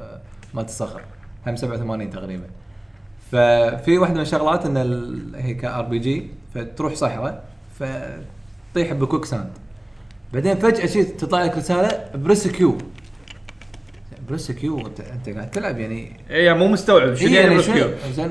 مالت الصخر. هم 87 تقريبا. ففي واحدة من الشغلات إن ال... هي ك RPG فتروح صحراء فتطيح ب quicksand بعدين فجأة شيء تطلع لك رسالة press Q. press Q انت انت قاعد تلعب يعني. اي يعني مو مستوعب شنو إيه يعني شنو press Q زين.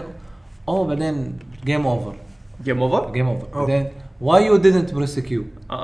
أوه بعدين game over game over؟ game over بعدين why you didn't press Q.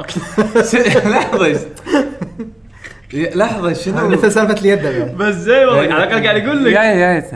لحظة. لحظة شنو؟ مثل سالفة اليد بس زي والله على الأقل قاعد يقول لك. جاي جاي ف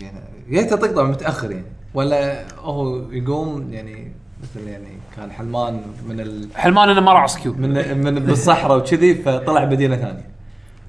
يعني يا تقطع متأخر يعني. ولا هو يقوم يعني مثل يعني كان حلمان من ال... حلمان إنه ما راح سكيو من من بالصحراء وكذي فطلع مدينه ثانية.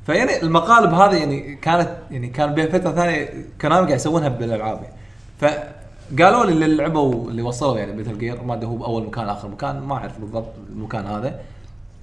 فيعني المقالب هذه يعني كانت يعني كان بين فترة ثانية Konami قاعد يسوونها بالألعاب يعني. فقالوا لي اللي لعبوا اللي وصلوا يعني Metal Gear ما أدري هو بأول مكان آخر مكان ما أعرف بالضبط المكان هذا.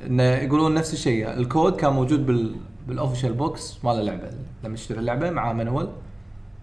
انه يقولون نفس الشيء الكود كان موجود بال بال official box مال اللعبة لما تشتري اللعبة مع manual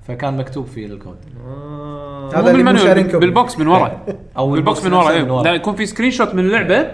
فكان مكتوب فيه الكود. آه. هذا اللي مو. بال box من ورا أو بال box من ورا أيوه. لا يكون في screenshot من اللعبة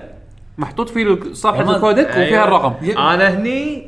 محطوط فيه صفحة والله. ال codec وفيها أيوة. الرقم. أنا هني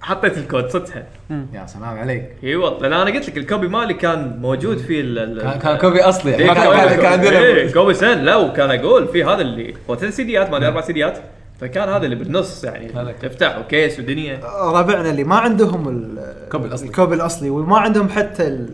حطيت الكود صدتها يا سلام عليك. اي والله لأن أنا قلت لك ال copy مالي كان موجود في ال- ال كان كان copy أصلي. إيه، ما كان كان- كان عندنا. إيه، copy سن لا وكان أقول في هذا اللي هو ثلاث سيديات مالي أربع سيديات فكان هذا اللي بالنص يعني. تفتح وكيس ودنيا. ربعنا اللي ما عندهم ال- الكوبي الأصلي. الكوبي الأصلي وما عندهم حتى ال...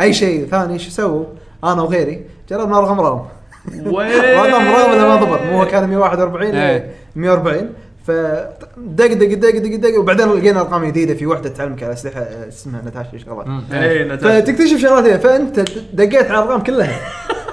أي شيء ثاني. شو سووا؟ أنا وغيري جربنا ارقام رام رقم رام ولا ما ضبط. مو هو كان 141 إيه. 140 فدق دق دق دق دق وبعدين لقينا أرقام جديدة في واحدة تعلمك على أسلحة اسمها نتاشا شغلات إيه، نتاشا. فتكتشف شغلات فأنت دقيت على الأرقام كلها.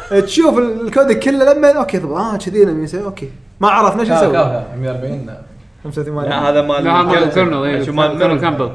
تشوف ال codec كله لما okay طب آه كذي okay. ما عرفنا شو نسوي. 140 لا 85 لا هذا مال لا مال اي شو مال Colonel Campbell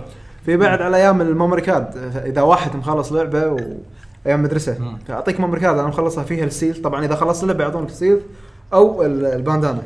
في بعد على أيام ال memory card إذا واحد مخلص لعبة و أيام مدرسة مم. فاعطيك memory card أنا مخلصها فيها ال stealth. طبعا إذا خلصت اللعبة يعطونك ال stealth أو ال- ال bandana.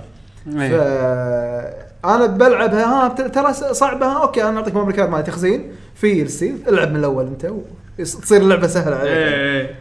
ف إيه. أنا بلعبها ها ترى صعبة ها okay أنا أعطيك memory card مال تخزين في ال stealth العب من الأول أنت تصير اللعبة سهلة عليك. إيه إيه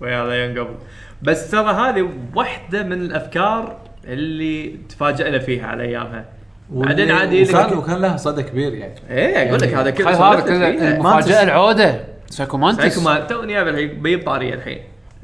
وهذا يوم قبل. بس ترى هذه واحدة من الأفكار اللي تفاجئنا فيها على أيامها. بعدين عاد وكان وكان لها صدى كبير يعني. إيه أقول لك هذا كله هذا كله. المفاجاه العودة. Psycho Mantis؟ Psycho توني جايب الحين بيب طاريه الحين.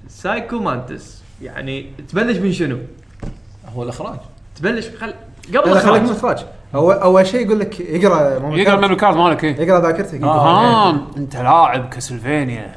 Psycho Mantis. يعني تبلش من شنو؟ هو الإخراج. تبلش خل قبل لا خليك من الإخراج. الاخراج أول شيء يقول لك يقرأ memory يقرأ. ال memory card مالك إيه؟ يقرأ ذاكرتك أها أنت لاعب Castlevania.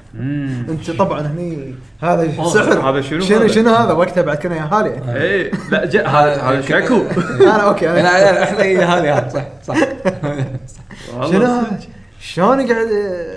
أنت طبعا هني هذا سحر. هذا شنو شنو هذا؟ شنو هذا؟ وقتها بعد كنا يا هالي. إيه لا جا- هذا هذا شاكو أنا okay انا إحنا هذه هذه صح صح. شنو هذا؟ شلون قاعد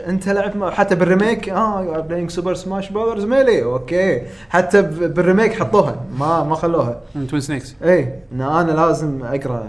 أنت لعبت حتى بال remake آه playing Super Smash Brothers Melee okay. حتى ب- بال remake حطوها ما ما خلوها. Twin Snakes اي ان أنا لازم أقرأ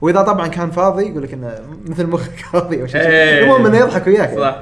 وإذا طبعا كان فاضي يقول لك إنه مثل مخك فاضي أو شيء إيه. المهم إنه يضحك وياك يعني. صح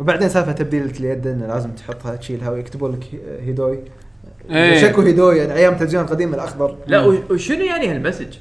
وبعدين سالفة تبديل اليد إنه لازم تحطها تشيلها ويكتبون لك هي- Hideo إيه. شكو Hideo يعني أيام التلفزيون القديم الأخضر لا وشنو يعني هال message؟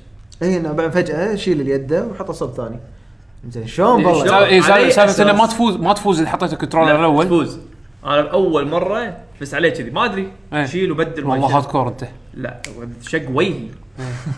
اي إنه بعد فجأة شيل اليد وحط صوب ثاني زين شلون إيه، والله سالفه إنه ما؟ تفوز ما تفوز إذا حطيت ال controller لا، الأول تفوز أنا باول مرة بس عليه كذي ما أدري. شيل وبدل والله شيل. hardcore أنت لا شق وجهي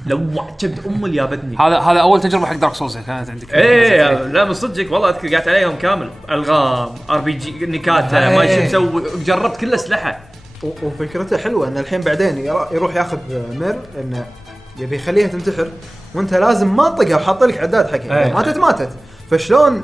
لوع كبد ام اللي جابتني. هذا هذا أول تجربة حق Dark Souls كانت عندك إيه لا من صدقك والله أذكر قعدت عليهم كامل. ألغام RPG Nikita ما إيه. شو مسوي. جربت كل أسلحة. وفكرته حلوة إن الحين بعدين يروح ياخذ ميرل إنه يبي يخليها تنتحر وأنت لازم ما تطقها وحاط لك عداد حقها. إذا ماتت ماتت. فشلون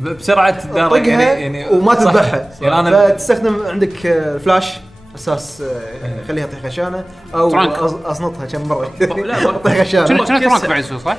بسرعة تدرج تطقها يعني يعني وما. تذبحها؟ يعني أنا فتستخدم عندك آه، فلاش أساس آه، يخليها تطيح غشيانة أو tranq. اصنطها كم مرة. لا، تطيح شنو كسر. tranq بعد يصير صح؟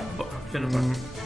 شنو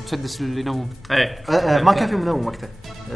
مسدس اللي ينوم إيه. آه، آه، ما كان في منوم وقتها.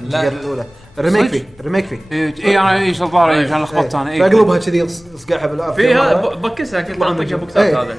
لا. الأولى. ال remake صدق؟ فيه ال remake فيه اي اي أنا اي شطاره كان لخبطت أنا اي فأقلبها كذي ص- صقعها بالأرض فيها ب- بكسها كنت طبعاً اطقها إيه. بوكسات هذا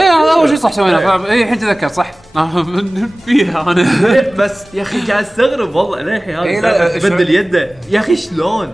اي هذا أول شيء صح سوينا اي الحين تذكرت صح؟ فيها أنا. إيه، بس يا أخي قاعد أستغرب والله للحين إيه، هذا بدل يده. يا أخي شلون؟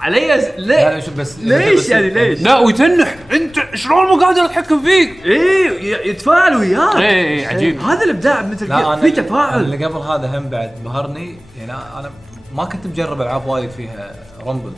علي؟ ز- لا لا؟ شوف بس ليش بس- يعني؟ ليش؟ لا ويتنح. انت شلون مو قادر اتحكم فيك؟ إيه ي- يتفاعل وياك. اي اي عجيب. هذا الإبداع بمثل أنا في تفاعل. اللي قبل هذا هم بعد بهرني. يعني أنا ما كنت مجرب ألعاب وايد فيها rumble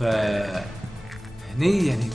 ف هني يعني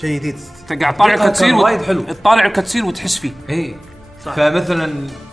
شيء جديد. انت قاعد تطالع ال cutscene وايد حلو. تطالع ال cutscene وتحس فيه. اي صح. فمثلا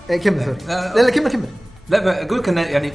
اي كمل. لا لا كمل كمل. لا بقول لك إنه يعني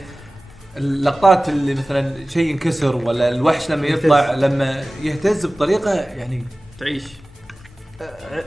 اللقطات اللي مثلا شيء ينكسر ولا الوحش لما يهتز. يطلع لما يهتز بطريقة يعني تعيش.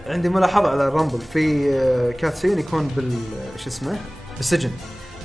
عندي ملاحظة على ال rumble في آه، cutscene يكون بال شو اسمه؟ بالسجن.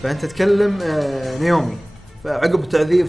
فأنت تكلم آه، ناومي. فعقب التعذيب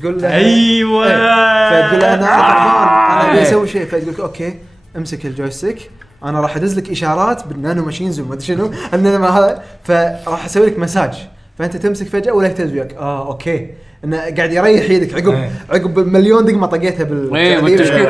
تقول له أيوة. إيه. فتقول له أنا أنا أبي. أسوي شيء. فتقول لك okay امسك ال joystick. أنا راح أدز لك إشارات بال nanomachines وما أدري شنو. ان أنا ما هذا فراح أسوي لك مساج. فأنت تمسك فجأة ولا يهتز وياك. آه okay. إنه قاعد يريح يدك. عقب إيه. عقب مليون دقمة طقيتها بال اي بالتعذيب. والتشكيل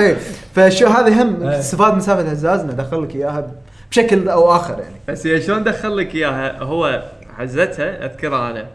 إيه. فشو هذه هم؟ إيه. استفاد من سالفة الهزاز انه دخل لك إياها بشكل أو آخر يعني. بس يا شلون دخل لك إياها؟ هو حزتها اذكرها أنا.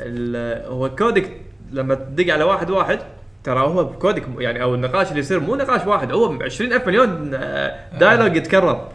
ال- هو codec لما تدق على واحد واحد ترى هو codec يعني أو النقاش اللي يصير مو نقاش واحد هو 20000 مليون آه، dialogue يتكرر.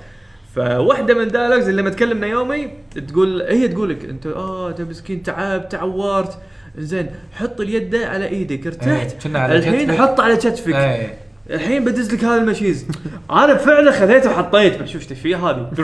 فواحدة من ال dialogues اللي لما تكلم ناومي تقول هي تقول لك أنت آه أنت مسكين تعبت تعورت. زين حط اليد على إيدك ارتحت. إيه، على الحين. حط على كتفك اي الحين بدز لك هذا المساج. أنا فعلا خذيته وحطيته شوف إيش فيه هذه.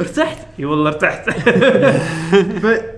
ارتحت. إي والله ارتحت.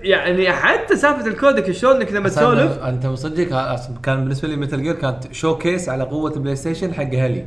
يعني حتى سالفة ال codec شلون إنك لما تسولف أنت مصدق؟ كان بالنسبة لي Metal Gear كانت showcase على قوة البلاي ستيشن حق أهلي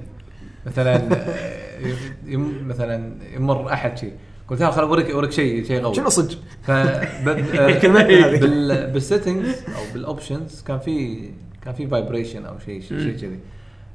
مثلا يم مثلا يمر أحد شيء. قلت له خل اوريك أوريك شيء شيء قوي شنو صدق؟ ف بال settings أو بال options كان في كان في vibration أو شيء شيء كذي.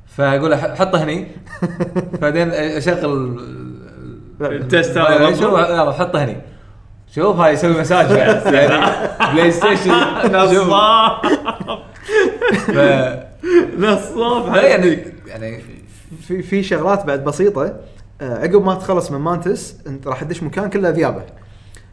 فأقول له حطه هني. بعدين أشغل ال test يلا حطه هني. شوف هاي يسوي مساج بعد. يعني بلاي ستيشن نصاب. نصاب يعني يعني في في شغلات بعد بسيطة. آه، عقب ما تخلص من مانتس انت راح تدش مكان كله ذيابة.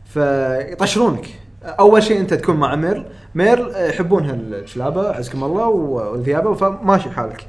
فيطشرونك. أول شيء انت تكون مع ميرل ميرل آه، يحبونها الچلابه عزكم الله والذيابة فماشي حالك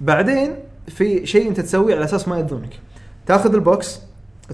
بعدين في شيء انت تسويه على أساس ما يأذونك. تاخذ ال box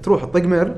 تروح تطق ميرل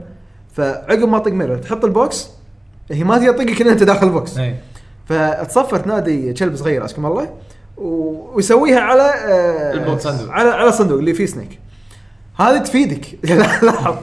فعقب ما تطق ميرل تحط ال box هي ما تقدر تطقك إلا انت داخل ال box. إيه. فتصفر تنادي كلب صغير عزكم الله. ويسويها على آه،. صندوق. على على الصندوق اللي فيه سنيك هذه تفيدك لاحظ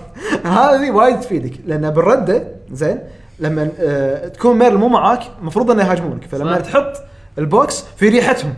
هذه وايد تفيدك لأن بالردة زين لما آه تكون ميرل مو معاك المفروض إنه يهاجمونك فلما صح. تحط ال box في ريحتهم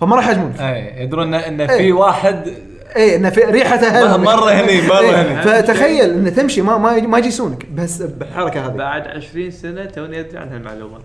فما راح يهاجمونك اي يدرون إن إن في إيه. واحد اي انه في ريحته هالمرة هني، مرة إيه، هني. فتخيل إنه تمشي ما ما ما يجيسونك بس بالحركه هذه بعد 20 سنة توني أدري عن هالمعلومه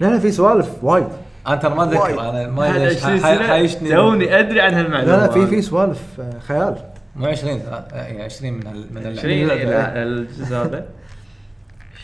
لا لا في سوالف وايد أنت أنا ما. اتذكر أنا ما أدري ليش 20 حي- سنة حايشني توني أدري عن هالمعلومة لا لا في في سوالف آه، خيال مو 20 آه، يعني 20 من هال- من اللعبة. 20 لا، إلى لا. الجزء هذا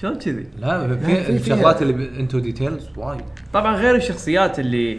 شلون كذي؟ لا لا، في في- الشغلات فيها. اللي انتو details وايد طبعا غير الشخصيات اللي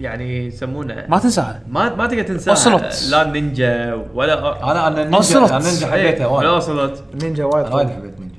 يعني يسمونه ما تنساها ما ما تقدر تنساها أوسلوت. لا نينجا ولا أنا أنا Ninja Ocelot. أنا نينجا إيه، حبيته ولا وايد Ocelot Ninja وايد أنا وايد. حبيت نينجا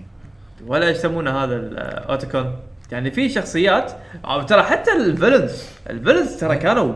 ولا إيش يسمونه هذا ال Otacon يعني في شخصيات أو ترى حتى ال villains ال villains ترى كانوا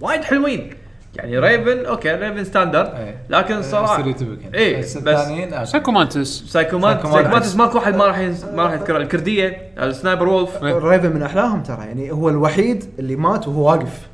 وايد حلوين يعني Raven أوكي Raven standard إيه. لكن الصراحه stereotypic إيه بس آه. Psycho Mantis Psycho Mantis. Psycho Mantis ماكو واحد ما راح ما راح يذكره الكردية ال Sniper Wolf Raven من أحلاهم ترى يعني هو الوحيد اللي مات وهو واقف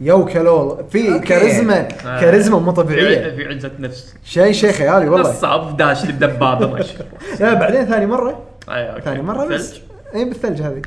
ياكلون فيه. كاريزما آه. كاريزما مو طبيعية في عزة نفس شيء شيء خيالي والله نصاب داش الدبابه ما شاء الله لا بعدين ثاني مرة أوكي. ثاني مرة بس. اي بالثلج هذه.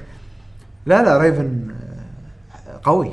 لا لا Raven آه، قوي.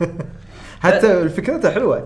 حتى فكرته حلوة.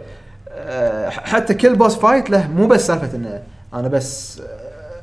آه، حتى كل boss fight له مو بس سالفة إنه أنا بس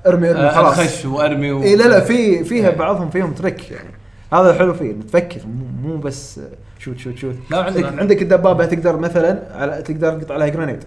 أرمي أرمي خلاص. أخش وأرمي و... اي لا لا في فيها إيه. بعضهم فيهم trick يعني. هذا الحلو فيه تفكر مو- مو بس shoot shoot shoot لا، عندك- عندك الدبابة تقدر مثلا على تقدر تقط عليها grenade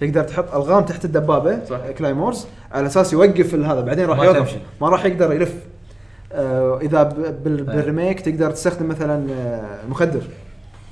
تقدر تحط ألغام تحت الدبابة صح. claymores على أساس يوقف هذا بعدين راح يوقف. ما راح يقدر يلف. إذا ب- بال- إيه. بال remake تقدر تستخدم مثلا آه، مخدر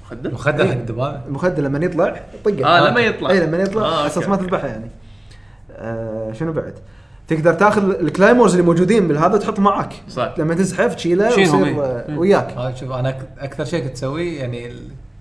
مخدر مخدر حق إيه. الدبابه المخدر لما يطلع طقة آه لما يطلع اي لما يطلع آه، على أساس أوكي. ما تذبحه يعني آه شنو بعد؟ تقدر تاخذ ال claymores اللي موجودين بالهذا تحط معك صح. لما تزحف تشيله ويصير إيه. آه، وياك آه، شوف أنا أكثر شيء كنت أسويه يعني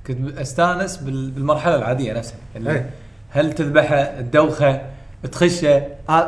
كنت أستأنس بال- بالمرحلة العادية نفسها اللي إيه. هل تذبحه تدوخه تخشه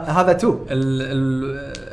هذا تو ال ال ال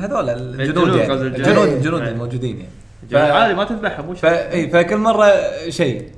هذول الجنود الجنود يعني الجنود. الجنود إيه. إيه. الموجودين يعني عادي ما تذبحها مو ف... شيء اي فكل مرة شيء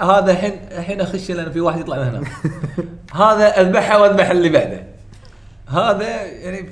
هذا الحين الحين أخش لأن في واحد يطلع من هنا هذا أذبحه وأذبح اللي بعده هذا يعني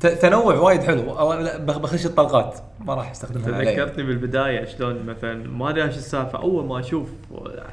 تنوع وايد حلو أو لا بخ- بخش الطلقات ما راح أستخدمها تذكرتني بالبداية شلون مثلا ما أدري إيش السالفة أول ما أشوف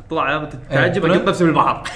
طلع علامه إيه. التعجب اقط نفسي بالبحر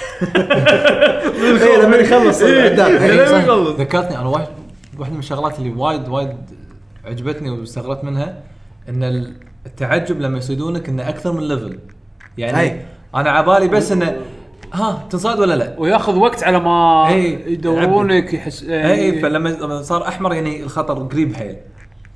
اي لما يخلص إيه. إيه. إيه. لما صح. يخلص. ذكرتني أنا واحد واحدة من الشغلات اللي وايد وايد عجبتني واستغربت منها إن التعجب لما يصيدونك إنه أكثر من level يعني أي. أنا عبالي بس إنه ها تنصاد ولا لا؟ وياخذ وقت على ما يدورونك يحس اي فلما لما صار أحمر يعني الخطر قريب حيل.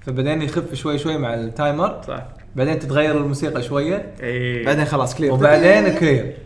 فبعدين يخف شوي شوي مع ال timer. صح. بعدين تتغير الموسيقى شوية. اي بعدين خلاص clear وبعدين clear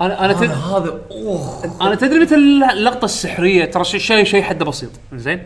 أنا أنا هذا تد... هذا أوه. أنا تدري متى اللقطة السحرية؟ ترى شيء شيء شيء حده بسيط. زين؟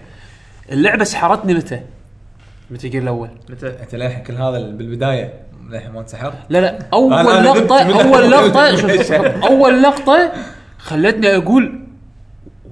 اللعبة سحرتني متى؟ Metal Gear الأول متى أنت للحين كل هذا بالبداية للحين ما انسحر لا لا أول لقطه أول. لقطه شوف، أول لقطة خلتني أقول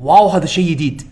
wow هذا شيء جديد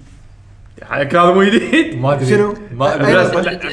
حق هذا مو جديد ما أدري. شنو؟ ما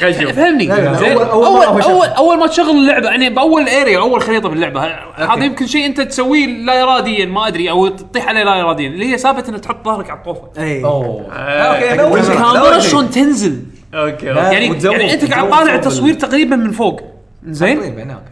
نشوف. فهمني. زين؟ اول. اول اول ما تشغل اللعبة يعني بأول area أول خريطة باللعبه هذا يمكن شيء أنت تسويه لا اراديا ما أدري أو تطيح عليه لا اراديا اللي هي سالفه إنك تحط ظهرك على الطوفة. اي أوه. آه، أوكي الكاميرا أول شيء. شلون تنزل؟ أوكي يعني يعني أنت قاعد طالع التصوير ال- تقريبا من فوق. زين؟ تقريبا هناك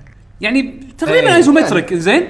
يعني تقريبا إيه. isometric زين؟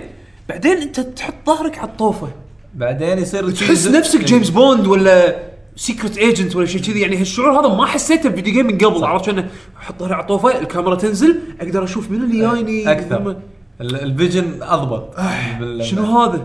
بعدين أنت تحط ظهرك على الطوفة. بعدين يصير تحس نفسك جيمس بوند ولا secret agent ولا شيء كذي. يعني هالشعور هذا ما حسيته ب video game من قبل عرفت انه أحط على الطوفة الكاميرا تنزل أقدر أشوف من اللي جايني. أكثر. ال vision أضبط. بال- شنو هذا؟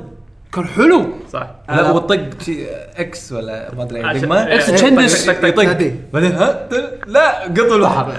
كان حلو. صح. لا وطق X ولا ما أدري دقمه X إيه، تشندس. طق- طق- طق- يطق. بعدين ها لا قط البحر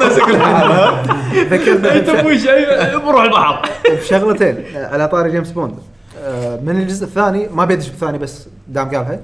مسك البحر ذكرتني أنت شيء بروح البحر. بشغلتين آه، على طاري جيمس بوند. آه، من الجزء الثاني ما بيدش بالثاني بس دام قالها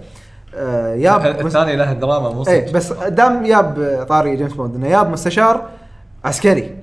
آه، ياب الثاني له دراما مو إيه صدق. بس دام ياب طاري جيمس بوند إنه ياب مستشار عسكري.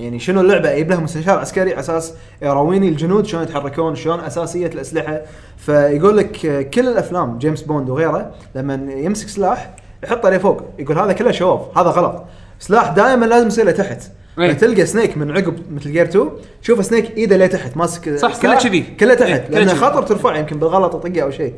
يعني شنو اللعبة؟ يجيب لها مستشار عسكري على أساس يراويني الجنود شلون يتحركون شلون اساسيه الأسلحة. فيقول لك كل الأفلام جيمس بوند وغيره لما يمسك سلاح يحط عليه فوق يقول هذا كله show off هذا غلط. سلاح دائما لازم يصير له تحت. إيه. فتلقى Snake من عقب Metal Gear 2 شوف Snake إيده لتحت ماسك صح، كله كذي. كله تحت إيه، كله لأنه كذي. خطر ترفع يمكن بالغلط تطقه أو شيء.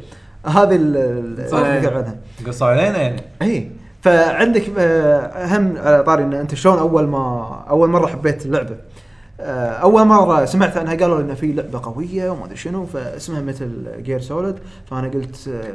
هذه ال- قصوا علينا يعني. اي فعندك آه، اهم على طاري إن أنت شلون أول ما أول مرة حبيت اللعبة؟ آه، أول مرة سمعت عنها قالوا إن في لعبة قوية وما أدري شنو فاسمها Metal Gear Solid فأنا قلت آه،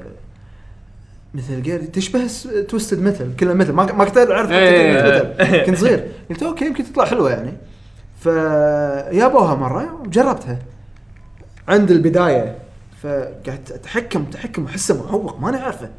Metal Gear تشبه Twisted Metal كلها metal. ما ما كنت أعرف إيه. metal. كنت صغير. قلت okay يمكن تطلع حلوة يعني. فيابوها مرة وجربتها. عند البداية فقعدت أتحكم تحكم أحسه معوق ماني عارفه.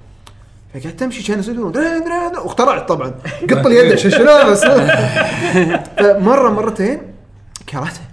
فقعدت تمشي كان درين واخترعت طبعا. قط اليد عشان شنو بس مره مرتين كرهتها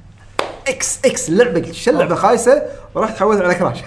إكس إكس اللعبة قلت شو اللعبة خايسة؟ ورحت حولت على كراش.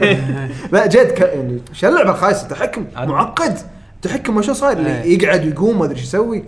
لا جد ك... يعني شو اللعبة الخايسه تحكم معقد. تحكم ما شو صاير اللي إيه. يقعد ويقوم ما أدري شو يسوي.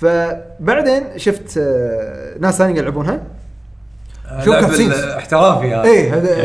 فبعدين شفت آه، ناس ثانيين يلعبونها. شو لعب cutscenes. الاحترافي هذا. إيه هذا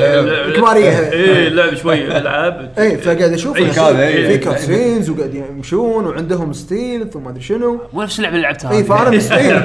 الكبارية. إيه. لعب شوي ألعاب. إيه فقاعد أشوف إيه، إيه. في cutscenes وقاعد يمشون وعندهم stealth وما أدري شنو. مو نفس اللعبة اللي لعبتها. اي. فأنا مستحيل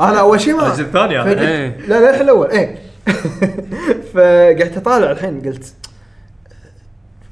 أنا أول شيء ما الجزء الثاني إيه. لا لا الحين الأول. إيه. فقعدت أطالع الحين قلت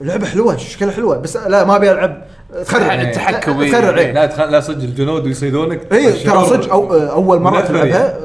لعبة حلوة شكلها حلوة بس لا ما أبي ألعب. تخرع. التحكم، لا، إيه. تخرع. إيه. لا تخ- لا صدق الجنود ويصيدونك اي ترى صدق أو أول مرة تلعبها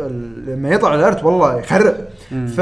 لما يطلع ال alert والله يخرع. ف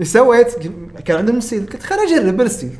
إيش سويت؟ كان عندهم stealth قلت خليني أجرب بال stealth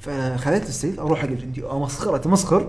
فخذيت ال stealth أروح أقول عندي امسخره تمسخر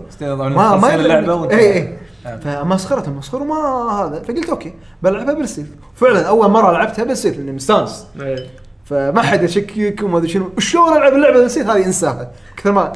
مخلصين اللعبة وأنت- اي اي. فمسخرة تمسخر وما هذا. فقلت okay بلعبها بال stealth فعلا أول مرة لعبتها بال stealth لأني مستانس. إيه. فما حد يشكك وما أدري شنو. شلون ألعب اللعبة بال stealth هذه إنساها. كثر ما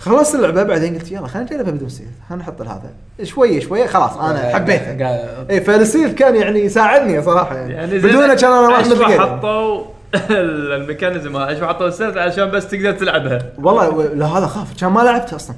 خلصت اللعبة بعدين قلت يلا خلينا نجربها بدون stealth خلينا نحط هذا. شوية شوية. خلاص أنا حبيتها. قاعد- اي فال stealth كان يعني يساعدني صراحة يعني, يعني بدونه كان أنا واحد غيري. حطوا؟ ال mechanism اشوى حطوا ال stealth عشان بس تقدر تلعبها؟ والله لا هذا خاف. كان ما لعبته أصلا.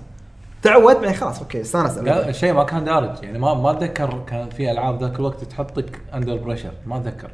تعودت بعدين خلاص okay ألعبها. الشيء ما كان دارج. يعني ما ما أتذكر كان في ألعاب ذاك الوقت تحطك under pressure ما أتذكر.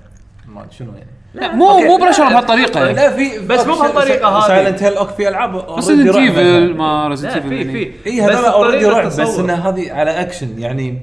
ما شنو يعني؟ لا مو okay، مو pressure لا، بهالطريقة. يعني. لا في بس مو بهالطريقة هذه. Silent Hill okay في العاب Resident Evil ما Resident لا Evil في في اي هذول already رعب بس. ان هذه على اكشن يعني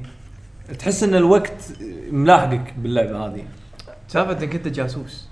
تحس إن الوقت ملاحقك باللعبة هذه. سالفه إنك أنت جاسوس.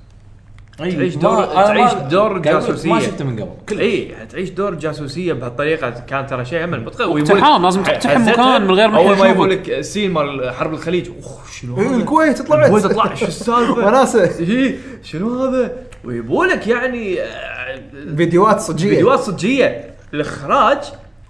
تعيش دور- تعيش دور جاسوسية. ما شفته من قبل كل اي تعيش دور جاسوسية بهالطريقة كان ترى شيء هم متقن لازم تقتحم مكان من غير ما أول ما. يبون لك scene مال حرب الخليج اوه شنو إيه، هذا؟ الكويت طلعت الكويت طلع شو السالفة؟ وناسة اي شنو هذا؟ ويبون لك يعني آه، فيديوهات صجية فيديوهات صجية الإخراج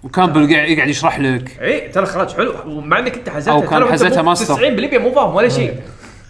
وكان يقعد يشرح لك اي ترى الاخراج حلو ومع إنك أنت حزتها أو كان حزتها ماستر. 90% مو فاهم ولا شيء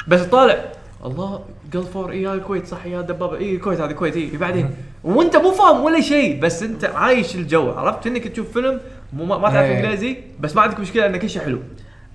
بس طالع الله Gulf War اي الكويت صح يا دبابة. اي الكويت هذه الكويت. اي بعدين؟ وأنت مو فاهم ولا شيء بس أنت عايش الجو. عرفت؟ إنك تشوف فيلم مو ما, تعرف إيه. إنجليزي بس ما عندك مشكلة ان كل شيء حلو.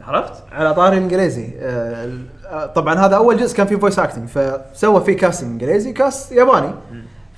عرفت؟ على طاري الانجليزي آه، طبعا هذا أول جزء كان فيه voice acting فسوى فيه cast إنجليزي cast ياباني.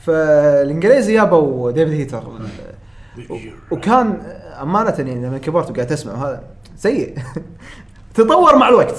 فالإنجليزي جابوا ديفيد هيتر وكان أمانة يعني لما كبرت وقعدت اسمع هذا سيء. تطور مع الوقت.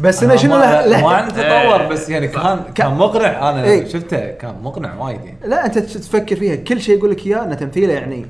بس انه شنو له, ما له عنده تطور بس يعني كان كان مقنع. أنا إيه. شفته كان مقنع وايد يعني. لا أنت تفكر فيها. كل شيء يقول لك إياه انه تمثيله يعني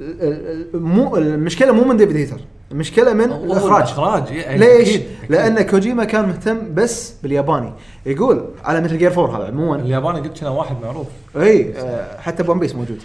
ال- ال- ال- مو المشكلة مو من ديفيد هيتر. المشكلة من الإخراج. الإخراج، يعني ليش؟ أكيد، أكيد. لأن كوجيما كان مهتم بس بالياباني. يقول على Metal Gear 4 هذا عموما. الياباني قلت كنا واحد معروف. اي آه، حتى ب One Piece موجود.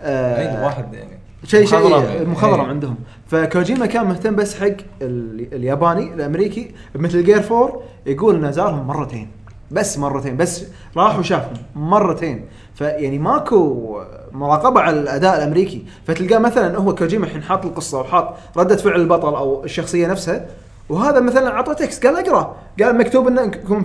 آه، أي واحد يعني. شيء شيء مخضرم. مخضرم إيه. عندهم. فكوجيما كان مهتم بس حق ال- الياباني الأمريكي Metal Gear 4 يقول إنه زارهم مرتين. بس مرتين. بس راح وشافهم مرتين. فيعني ماكو مراقبة على الأداء الأمريكي. فتلقاه مثلا هو كوجيما الحين حاط القصة وحاط ردة فعل البطل أو الشخصية نفسها. وهذا مثلا عطى text. قال أقرأ. قال مكتوب إنه يكون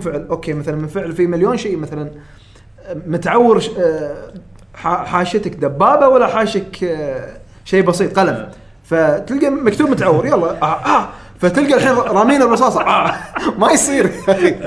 منفعل. okay مثلا منفعل في مليون شيء مثلا. متعور ش- آه، حاشتك دبابة ولا حاشك آه، شيء بسيط قلم فتلقى مكتوب متعور يلا آه آه فتلقى الحين رامين الرصاصة آه ما يصير إيه.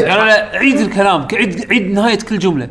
لا لا عيد الكلام عيد عيد نهاية كل جملة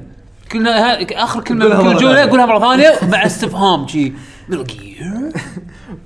كل نها... آخر كلمة من كل جملة. قولها مرة ثانية مع استفهام شي Metal Gear.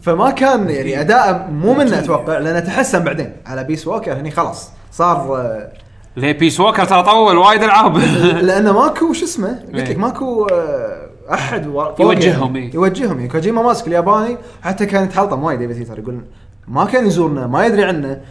فما كان يعني اداءه مو منه أتوقع لأنه تحسن بعدين على Peace Walker هني خلاص صار آه، ليه Peace Walker ترى طول وايد ألعاب لأنه ماكو شو اسمه قلت لك إيه. ماكو آه، أحد يوجههم، يعني. إيه. يوجههم يعني كوجيما ماسك الياباني حتى كان يتحلطم وايد ديفيد هيتر يقول ما كان يزورنا ما يدري عنه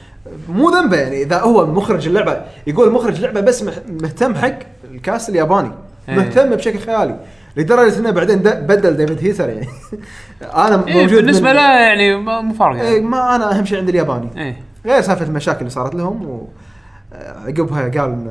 مو ذنبه يعني إذا هو مخرج اللعبة يقول مخرج اللعبة بس مهتم حق ال cast الياباني إيه. مهتم بشكل خيالي لدرجة إنه بعدين بدل ديفيد هيثر يعني أنا إيه موجود بالنسبة من- له يعني مو فارق إيه يعني ما أنا أهم شيء عندي الياباني إيه غير سالفة المشاكل اللي صارت لهم و آه، قال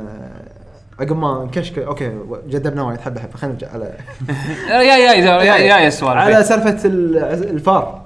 عقب ما انكشك okay جدبنا وايد حبة حبة. خلينا نرجع على يا يا يا يا يا السوالف على إيه. سالفة ال- الفار.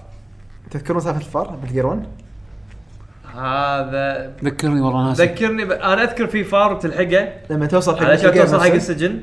تذكرون سالفة الفار بال Gear 1 هذا ذكرني والله ناسي. ذكرني ب... أنا أذكر في فار تلحقه لما توصل حق علشان توصل حق السجن.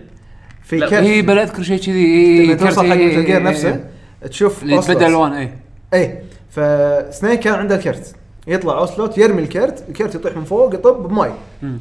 في كرت اي بلا أذكر شيء كذي. إيه، لما كرت توصل حق إيه، Metal Gear إيه، نفسه إيه. تشوف اللي. يتبدل الوان اي إيه. فسنيك كان عنده الكرت يطلع أوسلوت يرمي الكرت الكرت يطيح من فوق يطب بماي مم.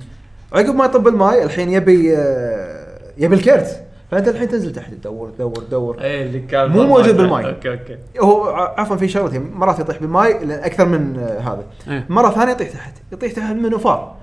عقب ما يطب بالماي الحين يبي آه، يبي الكرت فأنت الحين تنزل تحت تدور تدور تدور. اي اللي كان مو موجود بالماي. okay okay. هو ع- عفوا في شغلتين مرات يطيح بالماي لأن أكثر من آه، هذا. إيه. مرة ثانية يطيح تحت يطيح تحت منه فار.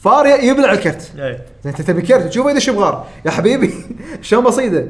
فار يبلع الكرت اي أنت تبي كرت تشوفه يدش بغار. يا حبيبي شلون بصيده؟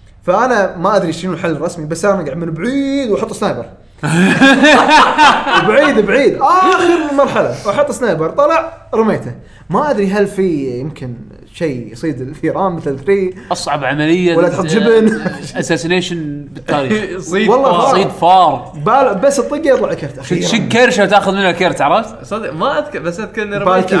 فأنا ما أدري شنو الحل الرسمي بس أنا قاعد من بعيد واحط sniper. بعيد بعيد. آخر مرحلة. واحط sniper. طلع رميته. ما أدري هل في يمكن شيء يصيد الفيران مثل 3 أصعب عملية ولا تحط جبن. assassination بالتاريخ. صيد والله. صيد فار. بال بس الطقة يطلع الكرت أخيراً. شك كرشه وتاخذ منه الكرت عرفت؟ صدق ما أذكر بس أذكر اني. رميته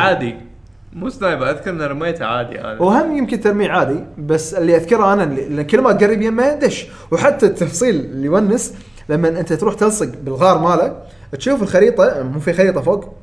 عادي. مو سنايبر أذكر اني رميته عادي أنا وهم يمكن ترميه عادي بس اللي أذكره أنا اللي كل ما تقرب يمه دش وحتى التفصيل اللي يونس لما انت تروح تلصق بالغار ماله تشوف الخريطة مو في خريطة فوق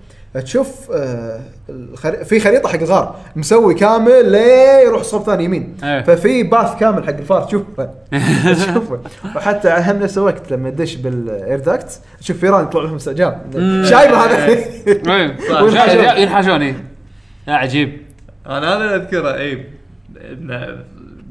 تشوف آه الخري... في خريطة حق الغار مسوي كامل ليه يروح صوب ثاني يمين. إيه. ففي باث كامل حق الفار تشوفه تشوفه وحتى هم نفس الوقت لما تدش بال air duct تشوف فيران يطلع لهم استعجاب شايبه هذا؟ إيه. وينحاشون. ينحاشون إيه. عجيب. أنا هذا اللي اذكره اي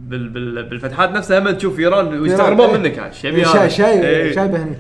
بال بال بالفتحات نفسها هم تشوف فيران ويستغربون إيه. منك عاد شيء شاي شاي إيه. شايبه هني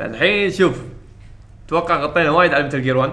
الحين شوف أتوقع غطينا وايد على Metal Gear 1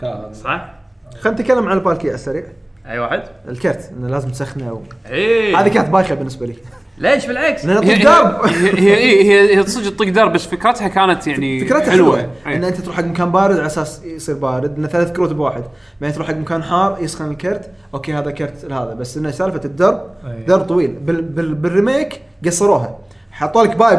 كان- صح؟ خلينا نتكلم عن البالكي على السريع أي واحد؟ الكرت إنه لازم تسخنه و... إيه هذه كانت بايخة بالنسبة لي ليش بالعكس؟ لأن هي طق درب هي هي هي, هي, هي صدق تطق درب بس فكرتها كانت يعني فكرتها حلوة. إيه. إن أنت تروح حق مكان بارد على أساس يصير بارد انه ثلاث كروت بواحد. بعدين تروح حق مكان حار يسخن الكرت okay هذا كرت هذا بس انه سالفة الدرب أي. درب طويل. بال بال بال remake قصروها. حطوا لك pipe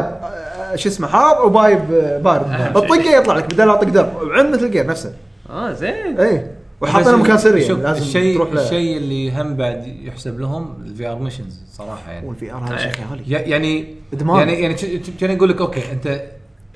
آه، شو اسمه حار و pipe آه، بارد. الطقة يطلع لك بدل لا طق درب. وعند مثل نفسه. آه زين. اي وحاطينه مكان سري يعني لازم الشيء تروح الشيء اللي هم بعد يحسب لهم ال VR missions صراحة يعني. وال VR هذا شيء خيالي ي- يعني إدمان. يعني يعني كان يقول لك okay أنت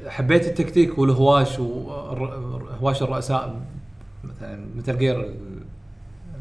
حبيت التكتيك والهواش وهواش الرؤساء مثلا Metal Gear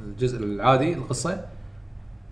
الجزء العادي القصة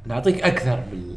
نعطيك أكثر بال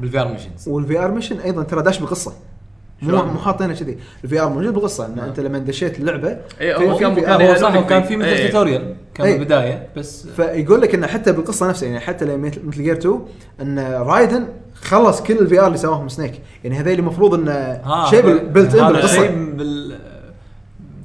بال VR missions وال VR mission أيضا ترى داش بقصة. مو؟ مو حاطينه كذي ال VR موجود بقصه إن أنت لما دشيت اللعبة إيه، في- هو في كان-. كان- هو صح وكان في مثل إيه. tutorial كان إيه. بالبداية بس فيقول لك انه حتى بالقصة نفسها يعني حتى لما Metal Gear 2 إن Raiden خلص كل ال VR اللي سواهم Snake يعني هذول المفروض انه شيء built in بالقصة شيء بال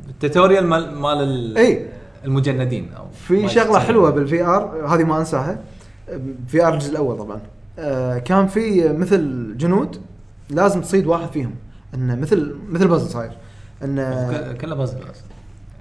ال tutorial مال مال ال- اي المجندين أو في شغلة. حلوة بال VR هذه ما أنساها VR الجزء الأول طبعا آه، كان في مثل جنود لازم تصيد واحد فيهم انه مثل مثل بازل صاير. انه كله بازل أصلا.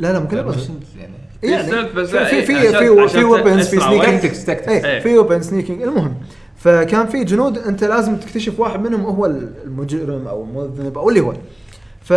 لا لا مو كله بازل يعني يعني بس في في في في, في weapons في أسرع sneaking إيه. في weapon sneaking المهم فكان في جنود أنت لازم تكتشف واحد منهم هو المجرم أو المذنب أو اللي هو. ف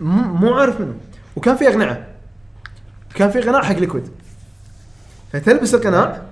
مو عارف منه. وكان في أقنعة. كان في قناع حق Liquid فتلبس القناع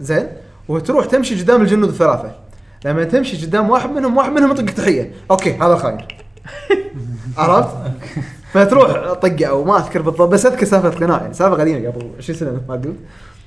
زين وتروح تمشي قدام الجنود الثلاثة. لما تمشي قدام واحد منهم واحد منهم يطق تحية أوكي هذا الخاين عرفت؟ فتروح طقه أو ما أذكر بالضبط بس أذكر سالفة القناع يعني سالفة قديمه قبل 20 سنة مثل ما قلت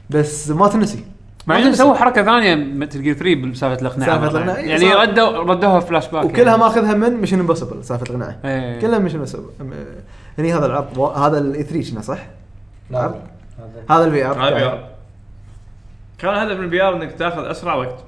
بس ما تنسي مع انهم سووا حركة ثانية Metal Gear 3 بسالفة القناع. القناع، إيه، يعني صار- ردوا ردوها فلاش باك وكلها يعني. ماخذها من Mission Impossible سالفة القناع إيه. كلها Mission Impossible هني هذا العرض هذا ال E3 كنا صح؟ لا، عرض؟ هذا- هذا ال VR هذا VR. كان الهدف من ال VR إنك تاخذ أسرع وقت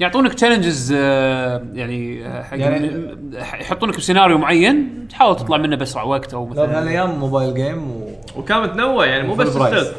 يعطونك challenges يعني آه، حق يعني- يحطونك بسيناريو معين تحاول تطلع منه بأسرع وقت أو لا مثلا بهالايام mobile game و وكان متنوع يعني مو بس. stealth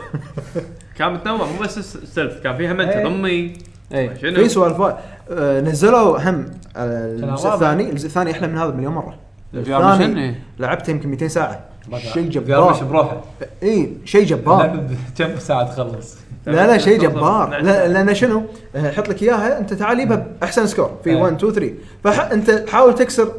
كان متنوع مو بس stealth كان في هم إيه. تضمي اي شنو في سوالف. آه، نزلوا هم آه، الجزء. الثاني الجزء الثاني أحلى من هذا مليون مرة الثاني إيه. لعبته يمكن 200 ساعة شيء VR جبار. بروحه اي شيء جبار بكم ساعة تخلص لا لا شيء جبار. من لا لأن شنو؟ آه، يحط لك إياها أنت تعال جيبها باحسن score في إيه. 1 2 3 فانت حاول تكسر.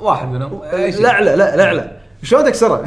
واحد منهم. لا لا لا لا لا شلون تكسرها؟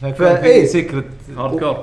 فيكون فا- في إيه. secret hardcore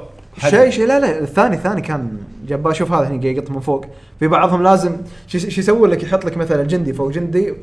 شيء شيء لا لا. الثاني الثاني كان جبار. شوف هذا قاعد يقط من فوق. في بعضهم لازم شو يسوي لك؟ يحط لك مثلا جندي فوق جندي.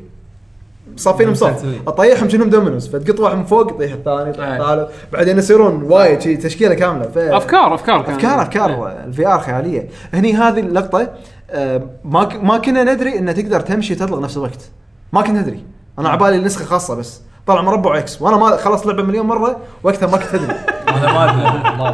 صافين مصف مسلسلين. أطيحهم شنهم dominoes. فتقط واحد من فوق يطيح الثاني يطيح أي. الثالث. بعدين يصيرون وايد شي تشكيلة كاملة. ف... أفكار أفكار أفكار أفكار. ال VR خيالية. هني هذه اللقطة آه، ما ك- ما كنا ندري انه تقدر تمشي وتطلق نفس الوقت. ما كنت ندري. أنا عبالي النسخه خاصة بس. طلع مربع X وأنا ما خلصت لعبة مليون مرة وقتها ما كنت أدري. أنا ما أدري. ما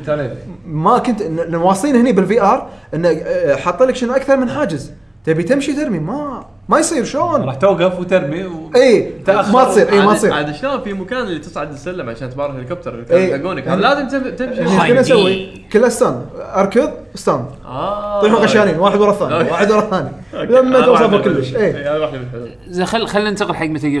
أدري. ما كنت ن- واصلين هني بالفي ار انه آه، حاط لك شنو أكثر من حاجز. تبي تمشي ترمي؟ ما ما يصير شلون؟ راح توقف وترمي و... إي. ما تصير إي ما تصير. عاد شلون في مكان اللي تصعد السلم عشان تبارك الهليكوبتر اللي إيه. كانوا يلحقونك هذا لازم تم- تمشي. إيش كنا أسوي؟ كله ستان أركض ستان آه. طيحوا غشانين واحد ورا الثاني. واحد ورا الثاني. لما هذا توصل كلش. إي. إيه، هذا واحد من الحلول زين خل خلينا ننتقل حق متل جير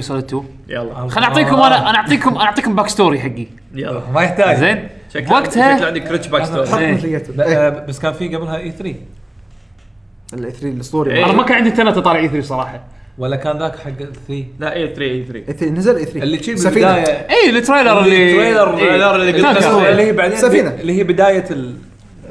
سوليد 2 يلا. خليني اعطيكم أنا أنا اعطيكم أنا أعطيكم باك ستوري حقي. يلا. ما يحتاج. زين. وقتها عندك rich backstory. مثل آه، بس كان في قبلها E3 ال E3 الاسطوري إيه. أنا ما كان عندي كنت طالع E3 صراحة. ولا كان ذاك حق 3 لا E3 E3 اي 3 نزل اي 3 اللي تشيل سفينة. بالبدايه اي ال trailer اللي ال trailer إيه. اللي قلت اللي هي بعدين سفينة. اللي هي بداية ال...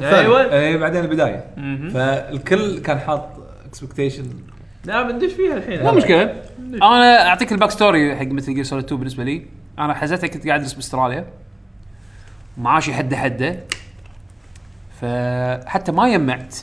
أيوه. اللي هي بعدين البداية. فالكل كان حاط expectation لا بندش فيها الحين. مو مشكلة. أنا أعطيك ال backstory حق Metal Gear Solid 2 بالنسبة لي. أنا حزتها كنت قاعد أدرس بأستراليا. معاشي حدة حدة. فحتى ما يمعت.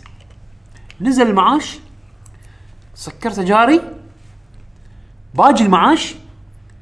نزل المعاش سكرت جاري باجي المعاش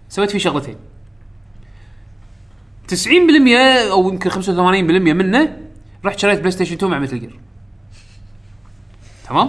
سويت فيه شغلتين. 90% أو يمكن 85% منه رحت شريت PlayStation 2 مع Metal Gear تمام؟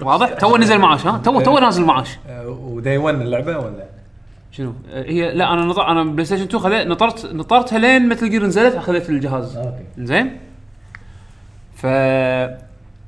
واضح؟ تو نزل معاش ها؟ تو تو نازل معاش. و day 1 اللعبة ولا؟ شنو؟ هي لا أنا نطر أنا PlayStation 2 خذيت نطرت نطرتها لين Metal Gear نزلت أخذت الجهاز. okay. زين؟ ف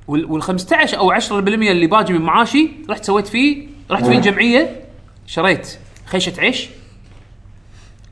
وال وال 15 أو 10% اللي باجي من معاشي رحت سويت فيه رحت في جمعية شريت خيشة عيش.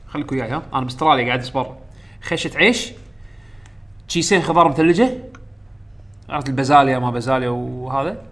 خليكم وياي ها. أنا بأستراليا قاعد برا خيشة عيش كيسين خضار مثلجة. عرفت البازاليا ما بازاليا وهذا.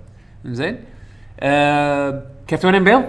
زين آه كرتونين بيض.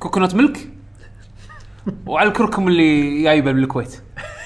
coconut milk. وعلى الكركم اللي جايبه من الكويت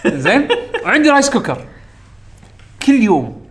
زين وعندي rice cooker. كل يوم.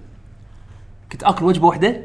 كنت آكل وجبة واحدة؟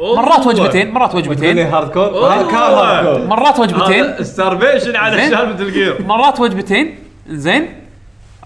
مرات وجبتين مرات وجبتين. hardcore hardcore مرات وجبتين. starvation علشان Metal Gear مرات وجبتين. زين.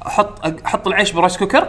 أحط أحط العيش ب rice cooker.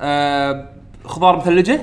آه خضار مثلجة.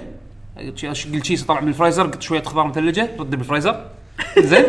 شي- اشق الچيس طلع من الفريزر قلت شوية خضار مثلجة. رد بالفريزر. زين.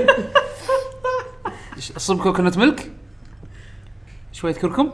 صب coconut milk. شوية كركم.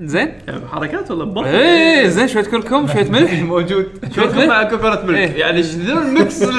زين؟ حركات ولا بط إيه زين شوية كركم شوية ملح. موجود. ملح. مع coconut milk إيه. يعني شنو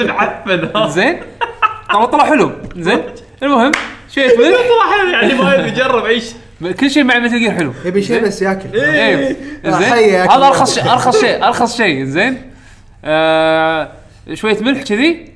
معفن؟ هذا زين. طلع طلع حلو. زين. المهم شوية ملح. طلع حلو يعني ما يبي يجرب أي شيء. كل شيء مع Metal Gear حلو. يبي شيء بس ياكل. إيه. زين. هذا أرخص شيء أرخص شيء أرخص شيء. زين. آه شوية ملح كذي.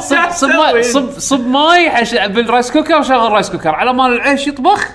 صب صب ماي صب صب ماي بال rice cooker وشغل ال rice cooker. على مال العيش يطبخ.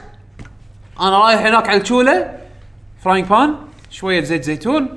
أنا رايح هناك على الشولة frying pan شوية زيت زيتون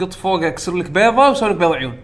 قط فوقه أكسر لك بيضة وسوي لك بيض عيون.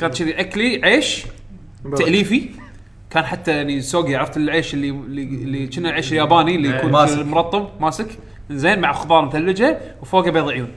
كانت كذي أكلي عيش تأليفي. كان حتى يعني سوقي عرفت العيش اللي اللي اللي كنا العيش الياباني اللي يكون ماسك. مرطب ماسك. زين مع خضار مثلجه وفوقه بيض عيون.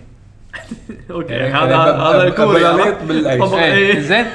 okay يعني هذا ب- هذا الكوري؟ بالعيش. إيه، إيه. زين.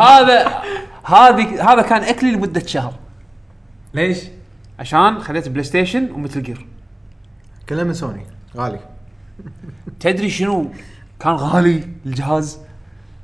هذا هذه هذا كان أكلي لمدة شهر. ليش؟ عشان خذيت PlayStation و Metal Gear كله من سوني. غالي. تدري شنو كان غالي الجهاز؟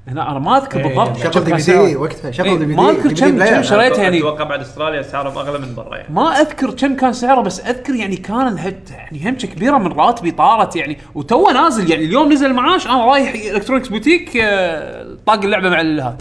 هنا أنا ما أذكر إيه، بالضبط. شغل دي بي سعره. دي وقتها. شغل دي بي دي ما أذكر كم- كم شريتها يعني. أتوقع بعد أستراليا سعرهم اغلى من برا يعني. ما أذكر كم كان سعره بس أذكر يعني كان الهد يعني همشة كبيرة من راتبي طارت يعني. وتو نازل يعني اليوم نزل المعاش أنا رايح الكترونكس بوتيك آه، طاق اللعبة مع هذا.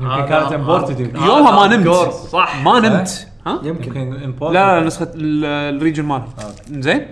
يمكن كانت امبورتد يومها ما نمت. صح ما نمت. يمكن. يمكن لا لا نسخة ال region مال آه، زين.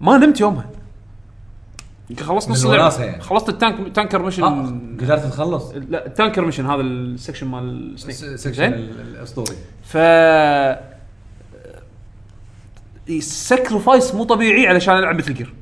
ما نمت يومها. خلصت نص اللعبة. يعني. خلصت ال tank tanker mission آه، قدرت تخلص. لا ال tanker mission هذا ال section مال ال Snake section الاسطوري ف sacrifice مو طبيعي علشان ألعب Metal Gear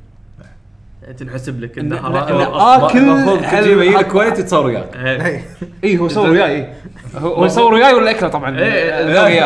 تنحسب لك إن- إنه هل- كوجيما يجي الكويت يتصور وياك. إيه. اي اي هو يصور وياي. إي. هو يصور وياي ولا اكله طبعا؟ إيه، ذوق إيه،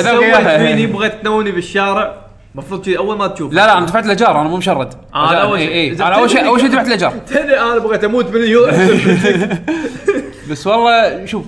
انت ذوق بغيت تنوني بالشارع. المفروض كذي أول ما تشوف لا لا أنا دفعت له جار أنا مو مشرد. آه، أنا أول إي- شيء. أنا أول شيء أول شيء دفعت له جار تدري أنا بغيت أموت من اليوم. بس والله شوف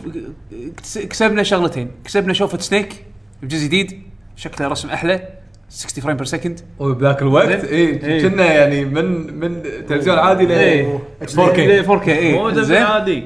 كس- كسبنا شغلتين. كسبنا شوفة سنيك بجزء جديد. شكله رسم أحلى. 60 فريم بير سكند وبذاك الوقت؟ اي كنا يعني من من تلفزيون عادي ل إيه. 4K 4K اي زين. عادي.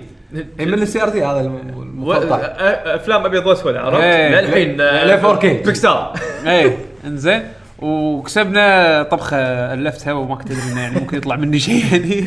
إي، من ال CRT هذا المقطع أفلام أبيض وأسود عرفت؟ إيه. للحين ل 4K. بيكسار اي إنزين. وكسبنا طبخة الفتها وما كنت أدري إنه يعني ممكن يطلع مني شيء يعني.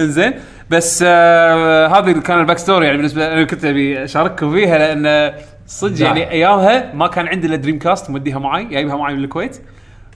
إنزين. بس آه هذه كان ال backstory يعني بالنسبة أنا كنت أبي أشارككم فيها لأن صدق. يعني ايامها ما كان عندي إلا Dreamcast موديها معي جايبها معي من الكويت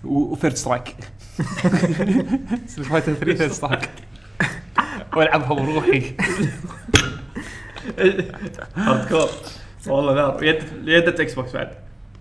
و Third Strike Fighter 3 Third Strike والعبها بروحي. hardcore والله نار يد يدة Xbox بعد.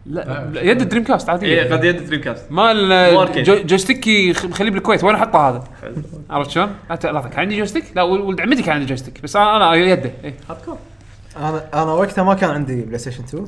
لا يد ال Dreamcast عادي. اي قد يد Dreamcast مال joystick ي مخليه بالكويت. وين أحطه هذا؟ عرفت شلون؟ لا كان عندي joystick لا ول- ولد عمتي كان عنده joystick بس أنا أنا يده. إيه. hardcore أنا أنا وقتها ما كان عندي PlayStation 2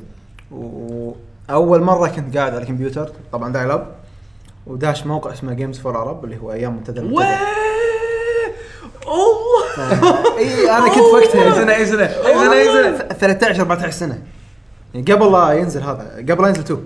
وأول مرة كنت قاعد على الكمبيوتر طبعا dial-up وداش موقع اسمه Games for Arab اللي هو أيام منتدى. الله! إي أنا كنت وقتها سنه إي سنه إي سنه إي سنه 13 14 سنة. يعني قبل لا ينزل هذا قبل لا ينزل 2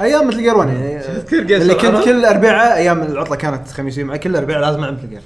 أيام Metal Gear 1 يعني اللي؟ كنت كل اربعاء أيام العطلة كانت خميس وجمعه كل اربعاء لازم ألعب Metal Gear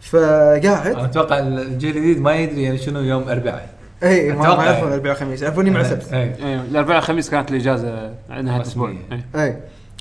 فقاعد. أنا أتوقع الجيل الجديد ما يدري يعني شنو يوم اربعاء اي ما أتوقع ما يعرفون يعني. اربعاء خميس يعرفوني مع سبت اي إيه الاربعاء الخميس كانت الاجازه نهايه الأسبوع. إيه. اي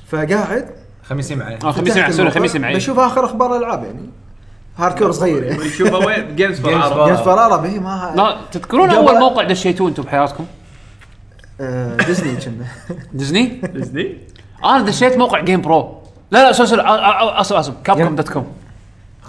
فقاعد خميسي معي آه خميس فتحت معي سوري معي بشوف اخر أخبار الالعاب يعني هارد كور صغير يعني شوفه وين جيمز فور Games عرب جيمز فور عرب هي ما لا تذكرون اول موقع دشيتوه أنتم بحياتكم؟ آه، ديزني كنا ديزني؟ ديزني أنا دشيت موقع جيم برو لا لا سوري سوري آه، آه، آه، اسف اسف كاب كوم دوت كوم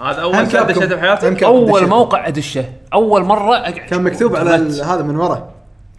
هذا أول كابكم. دشيته كابكم أول. موقع أدشه أول مرة أقعد- كان مكتوب على ال-. هذا من ورا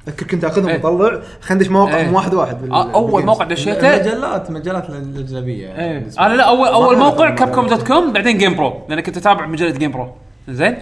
اذكر كنت أخذهم إيه. وأطلع خندش مواقع إيه. واحد واحد بال- آه، أول بال games. موقع دشيته المجلات مجلات الأجنبية يعني إيه بالنسبة أنا لا اول أول موقع Capcom dot com بعدين GamePro لأن كنت أتابع مجلة GamePro زين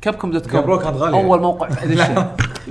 Capcom dot com GamePro كانت غالية. أول موقع أدشه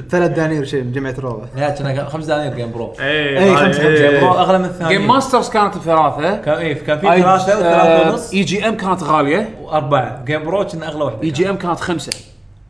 ثلاث دنانير شيء من جمعية الروضه لا كان خمس دنانير GamePro اي إيه، خمسة- خمسة. GamePro أغلى من الثاني Game Masters كانت بثلاثة كان اي كان في ثلاثة وثلاثه ونص EGM كانت غالية. واربعه GamePro كنا أغلى واحدة EGM كانت خمسة.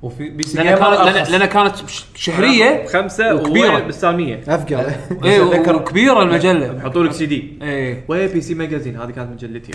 وفي بي سي لأن جيمر كانت لأن, كانت شهرية خمسة وكبيرة. وكبيرة. بالسالمية. أفقر. إيه أتذكر- وكبيرة المجلة. يحطوا لك سي دي إيه. وين بي سي ماجازين هذه كانت مجلتي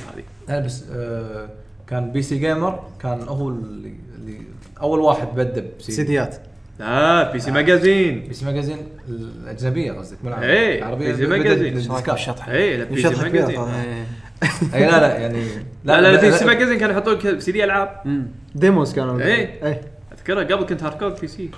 هذه. بس آه كان بي سي جيمر كان هو اللي, اللي أول واحد بدأ بسي سيديات. لا بي سي ماجازين. بي سي ماجازين الأجنبية قصدك؟ مو. إيه، العربية بي سي ماجازين. الشطحه اي لا بي سي ماجازين. إيه. اي لا لا يعني لا لا بي سي ماجازين كانوا يحطوا لك سي دي ألعاب. ديموز كانوا. إيه. إيه. أذكرها قبل كنت هارد كور بي سي.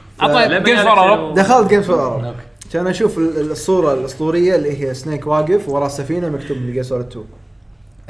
جيمز قال فور دخلت جيمز فور. كان أشوف ال- ال- الصورة الأسطورية اللي هي سنيك واقف ورا السفينة مكتوب من سوليد 2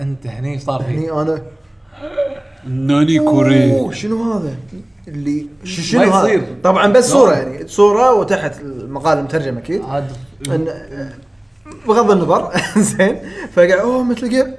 أنت هني صار هني أنا. ناني كوري. أوه شنو هذا؟ اللي شنو ما هذا؟ يصير. طبعا بس. صورة يعني صورة وتحت المقال مترجم أكيد عاد بغض النظر. زين. فقاعد أوه مثل جيم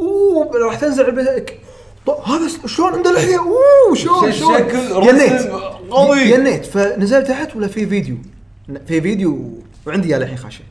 أوه راح تنزل طب هذا شلون عنده لحيه أوه شلون شكل ينيت. قوي. ينيت. فنزلت تحت ولا في فيديو؟ في فيديو وعندي اياه الحين خاشه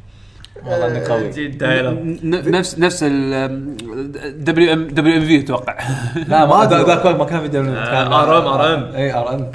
والله انه قوي دايلر ن- نفس نفس ال دبليو ام دبليو ام في أتوقع. لا ما ذاك ما كان في دبليو كان. آه، RM RM. إي ار ام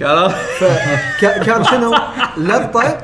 كان شنو؟ لقطة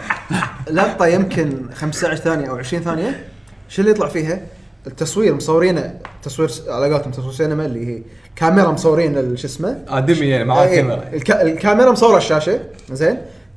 لقطة يمكن 15 ثانية أو 20 ثانية. شو اللي يطلع فيها؟ التصوير مصورينه تصوير على قولتهم تصوير سينما اللي هي كاميرا مصورين شو اسمه؟ ادمي يعني مع الكاميرا. الك... الكاميرا مصورة الشاشة زين.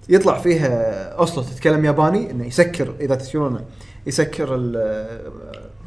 يطلع فيها اوسلو تتكلم ياباني إنه يسكر إذا تشوفونه يسكر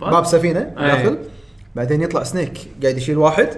باب سفينة داخل. بعدين يطلع سنيك قاعد يشيل واحد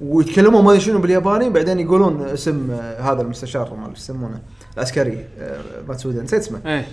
ويتكلموا ما أدري شنو بالياباني بعدين يقولون اسم آه، هذا المستشار ما يسمونه العسكري آه، ماتسودا نسيت اسمه. إيه.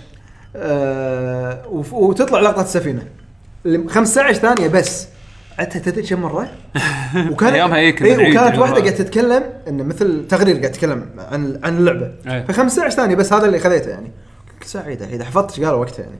آه وتطلع لقطة السفينة. اللي 15 ثانية بس. عدتها تدري كم مرة؟ وكان إيه كنا إيه نعيد وكانت واحدة. قاعدة تتكلم انه مثل تقرير قاعد تتكلم عن عن اللعبة. إيه. ف 15 ثانية بس هذا اللي خذيته يعني. كنت سعيدة إذا حفظت إيش قالوا وقتها يعني.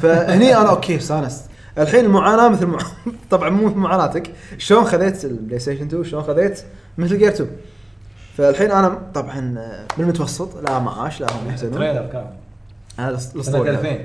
فهني أنا أوكي استانست الحين المعاناة مثل مع... طبعا مو مثل معاناتك. شلون خذيت ال PlayStation 2 شلون خذيت Metal Gear 2 فالحين أنا طبعا آه، بالمتوسط لا معاش لا هم يحزنون. trailer كان. هذا سنه الاسطوري 2000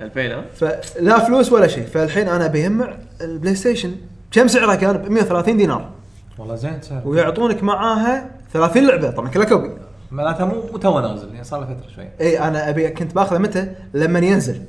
2000 ها؟ فلا فلوس ولا شيء. فالحين أنا بيجمع ال PlayStation كم سعرها كان؟ ب 130 دينار. والله زين سعر. ويعطونك معاها 30 لعبة. طبعا كلها copy. معناتها مو مو تو نازل يعني صار له فترة شوي. إي أنا ابي كنت باخذه متى؟ لما ينزل.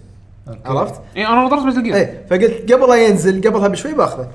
عرفت؟ اي أنا نظرت Metal Gear اي فقلت قبل لا ينزل قبلها بشوي باخذه.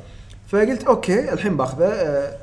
فقلت okay الحين باخذه. آه،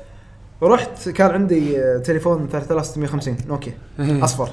رحت كان عندي آه، تليفون 3650 نوكيا أصفر.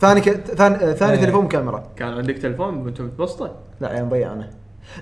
ثاني ك... ثاني آه، ثاني إيه. تليفون كاميرا كان عندك تليفون وأنت متبسطه لا يعني مضيع أنا.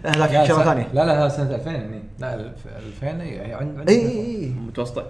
لا لا لا، شغلة سنة- ثانية. لا لا هذا سنة 2000 هني لا ألف- 2000 اي عند عند- اي اي اي متوسطة.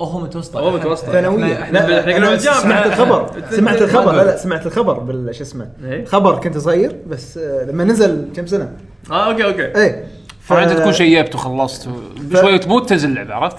هو متوسط. هو متوسط. ثانوية. أنا بالجامعة. سمعت الخبر. سمعت الخبر. لا لا. سمعت الخبر بال شو اسمه؟ إيه. خبر كنت صغير بس آه، لما نزل كم سنة؟ آه okay okay. إيه. فانت تكون شيبت وخلصت. شوي وتموت تنزل اللعبة عرفت؟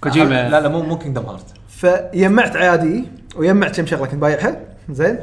كوجيما لا لا مو مو Kingdom Heart فيمعت عيادي ويمعت كم شغلة كنت بايعها زين.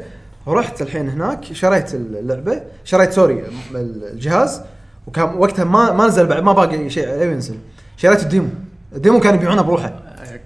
ورحت الحين هناك شريت اللعبة شريت sorry الجهاز. وكان وقتها ما ما نزل بعد ما باقي شيء عليه ينزل. شريت الديمو. الديمو كان يبيعونه بروحه.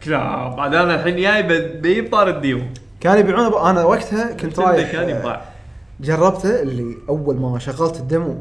كلاب بعد أنا الحين جاي بجيب طار الديمو. كان يبيعونه ب... أنا وقتها كنت رايح كان آه، ينباع جربته اللي أول ما شغلت الديمو.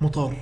مطر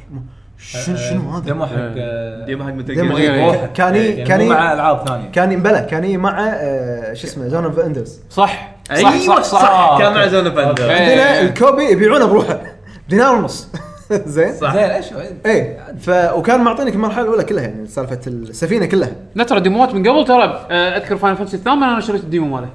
شنو شنو هذا؟ ديمو حق. آه، ديمو حق ديمو غير- جير. كان يعني كان ي- مع ألعاب ثانية. كان ينبلى كان مع آه، شو اسمه زون اوف اندرز صح. صح أيوه صح صح. كان مع زون اوف اندر أوكي. عندنا. الكوبي يبيعونه بروحه. دينار ونص. زين؟ صح. زين إيش إيه. ف وكان معطينك المرحله الأولى كلها يعني سالفة السفينة كلها. لا ترى ديموات من قبل ترى آه، أذكر Final Fantasy الثامن أنا شريت ال demo ماله.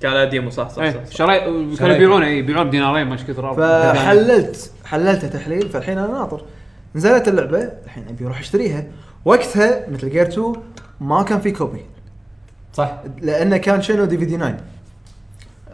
كان له demo صح صح إيه صح, صح. شريت كانوا يبيعونه اي يبيعونه بدينارين ما إيش كثر فحللت حللته تحليل فالحين أنا ناطر. نزلت اللعبة الحين أبي أروح أشتريها. وقتها Metal Gear 2 ما كان في copy صح. لأنه كان شنو؟ DVD 9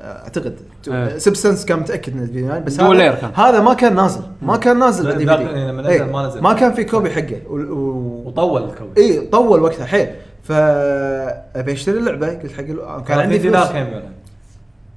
أعتقد. إيه. Substance كان متأكد إنه DVD 9 بس هذا كان. هذا ما كان نازل. ما كان نازل لا، DV ذاك- D لما نزل ما نزل. ما كان في copy حقه. و... و... وطول ال copy اي طول وقتها. حيل. فابي أشتري اللعبة. قلت حق ال- كان عندي دينار فلوس. كم يبيعونها؟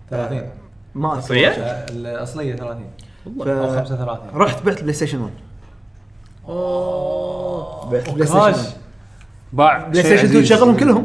30 ما. أصلية؟ الأصلية 30 ف... أو 35 رحت بعت PlayStation 1 بعت Play. Station 1 باع PlayStation 2 عزيز. تشغلهم كلهم؟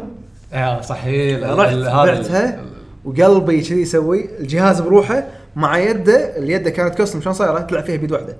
آه صحيح. رحت بعتها. وقلبي كذي يسوي الجهاز بروحه مع يده اليد كانت custom شلون صايرة؟ تلعب فيها بيد واحدة.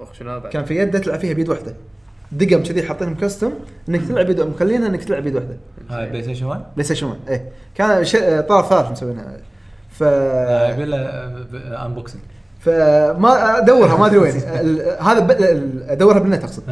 أخ، شنو هذا كان في يده تلعب فيها بيد واحدة. دقم كذي حاطينهم custom إنك تلعب بيد مخلينها إنك تلعب بيد واحدة. هاي PlayStation 1 PlayStation 1 إيه. كان ش... طرف ثالث مسوينها ف آه، يبي له unboxing فما أدورها ما أدري وين. هذا ب... ال- أدورها بالنت أقصد.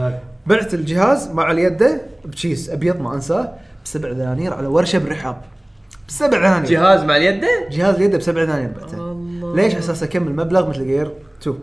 بعت الجهاز مع اليده بشيس أبيض ما أنساه بسبع دنانير على ورشة بالرحاب. بسبع دنانير جهاز مع اليد؟ جهاز اليد بسبع دنانير بعته ليش؟ أساس أكمل مبلغ مثل جير 2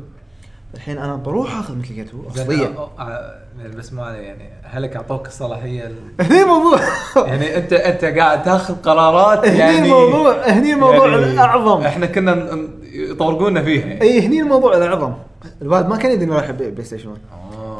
الحين أنا بروح أخذ مثل جير 2 زين أصلية. آه، بس ما يعني هلك اعطوك الصلاحية ال- هني الموضوع يعني انت أنت قاعد تأخذ قرارات هني يعني الموضوع هني الموضوع يعني الأعظم. إحنا كنا يطورقونا فيها يعني. إي هني الموضوع الأعظم. الوالد ما كان يدري رايح ابيع PlayStation 1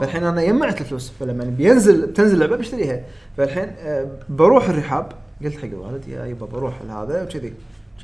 فالحين أنا جمعت الفلوس فلما بينزل بتنزل اللعبة بشتريها. فالحين آه، بروح الرحاب. قلت حق الوالد يا يبا بروح لهذا وكذي.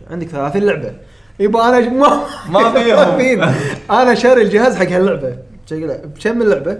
عندك 30 لعبة. يبا أنا ما ما فيهم. أنا شاري الجهاز حق هاللعبة. بكم اللعبة؟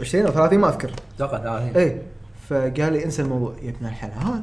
20 أو 30 ما أذكر. أتوقع 30 إيه. فقال لي انسى الموضوع. يا ابن الحلال.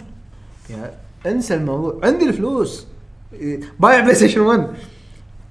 يا انسى الموضوع. عندي الفلوس. إيه، بايع PlayStation 1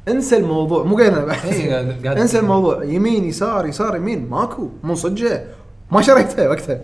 انسى الموضوع. مو قايل إيه، انسى الموضوع. يمين يسار يسار يمين. ماكو. مو صجه ما شريتها وقتها.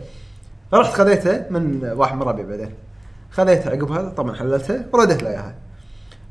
رحت خذيتها من واحد من ربعي بعدين. خذيتها عقبها طبعا حللتها ورديت له إياها.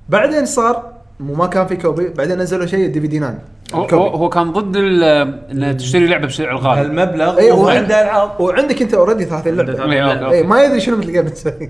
بعدين صار مو ما كان في copy بعدين نزلوا شيء DVD 9 هو, كان ضد ال- إنه تشتري لعبة بسعر غالي هالمبلغ اي وعنده العاب. وعندك أنت already 30 لعبة. عنده إيه،. اي ما يدري شنو Metal Gear تسوي.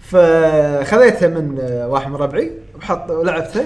فخذيتها من واحد من ربعي وحط لعبتها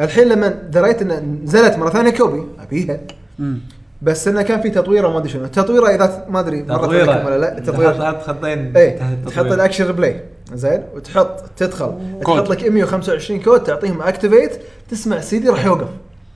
الحين لما دريت ان نزلت مرة ثانية copy أبيها. مم. بس إنه كان في تطويره ما أدري شنو. التطويره إذا ما أدري مرت تطويره. ولا لا؟ تحط التطويره تحط خطين اي تحت تحط. ال Action Replay زين؟ وتحط تدخل. تحط لك 125 كود تعطيهم activate تسمع السي دي راح يوقف.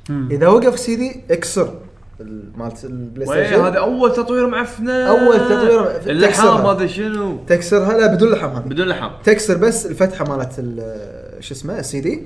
مم. إذا وقف السي دي اكسر ال- مالت البلاي ستيشن هذا أول تطوير معفنة. أول تطوير اللحام تكسرها. هذا شنو. تكسرها؟ لا بدون لحام هذا بدون لحام. تكسر بس الفتحة مالت ال- شو اسمه السي دي.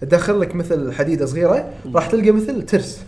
تدخل لك مثل حديدة صغيرة راح تلقى مثل ترس.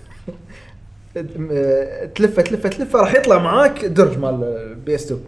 تلفه تلفه تلفه راح يطلع معاك درج مال ال PS 2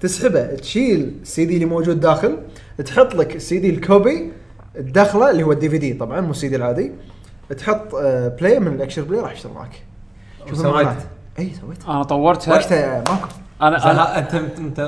تسحبه تشيل السي دي اللي موجود داخل تحط لك ال CD ال copy الداخله اللي هو ال DVD طبعا مو السي دي العادي. تحط آه، play من ال Action Replay راح يشتغل معك شوف. المعاناة. إي سويت. أنا طورتها. وقتها ماكو. أنا أنا انت انت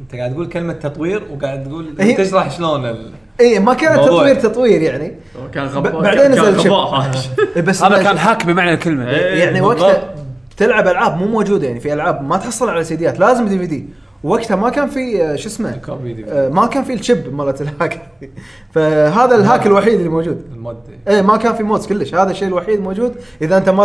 أنت قاعد تقول كلمة تطوير وقاعد تقول تشرح شلون ال... اي ما كانت موضوع. تطوير تطوير يعني. كان غباء بعدين نزل chip. بس هذا كان hack بمعنى الكلمة. إيه. يعني بالضبط. وقتها تلعب ألعاب مو موجودة يعني في ألعاب ما تحصل على سيديات لازم DVD. وقتها ما كان في آه، شو اسمه. آه، ما كان في ال chip مالت ال hack. فهذا ال hack الوحيد اللي موجود. ال mod. إيه ما كان في mods كلش. هذا الشيء الوحيد موجود. إذا أنت ما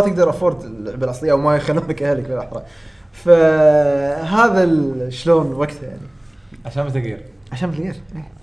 تقدر afford اللعبه الاصليه أو ما يخلونك أهلك بالاحرى فهذا شلون وقتها يعني. عشان Metal Gear عشان Metal Gear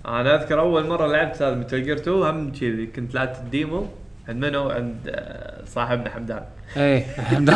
أنا أذكر أول مرة لعبت هذا Metal Gear 2 هم كذي كنت لعبت ال demo عند منو؟ عند آه، صاحبنا حمدان. إيه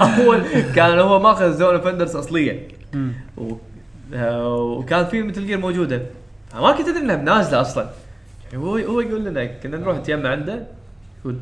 أول كان هو ماخذ Zone of Enders اصليه و... آه، وكان في Metal Gear موجودة. ما كنت أدري إنها نازله أصلا. يعني هو هو يقول لنا كنا نروح نتيمع عنده يقول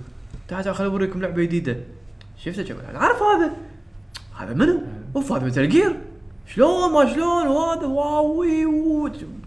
تعال تعال خليني أوريكم لعبة جديدة. شفته أنا عارف هذا؟ هذا منو؟ أوف هذا Metal Gear شلون؟ ما شلون؟ وهذا wow وي.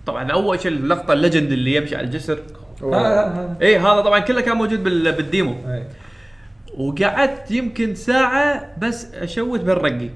طبعا أول شيء اللقطة ال legend اللي يمشي على الجسر. اي هذا طبعا كله كان موجود بال... بال demo. وقعدت يمكن ساعة بس أ shoot بالرقي.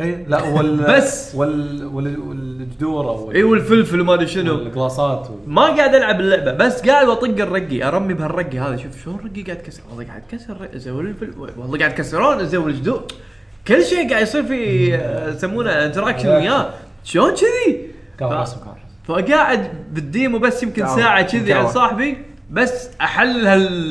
اي لا وال بس. وال وال والجدوره وال اي والفلفل وما أدري شنو. والقلاصات وال... ما قاعد ألعب اللعبة بس قاعد أطق الرقي أرمي بهالرقي هذا. شوف شلون الرقي قاعد يكسر والله قاعد الرقي، زول الفل والله قاعد يكسرون زول الجدور كل شيء قاعد يصير في آه، يسمونه انتراكشن وياه. شلون كذي؟ فقاعد بالديمو بس يمكن ساعة كذي عند. صاحبي بس احلل هال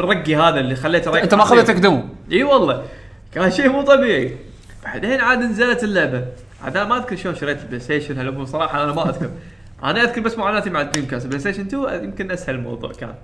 الرقي هذا اللي خليته رقي. أنت ما خذيتك دمو إي والله. كان شيء مو طبيعي. بعدين عاد نزلت اللعبة. عاد أنا ما أذكر شلون شريت البلاي ستيشن هلأ مو صراحة أنا ما أذكر. أنا أذكر بس معاناتي مع ال Dreamcast البلاي ستيشن 2 يمكن أسهل الموضوع كان.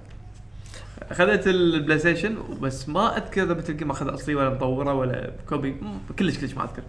أخذت البلاي ستيشن بس ما أذكر إذا مثل ما أخذها أصلي ولا مطورة ولا copy كلش كلش ما أذكر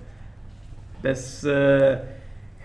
بس آه،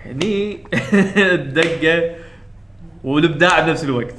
هني الدقة والإبداع بنفس الوقت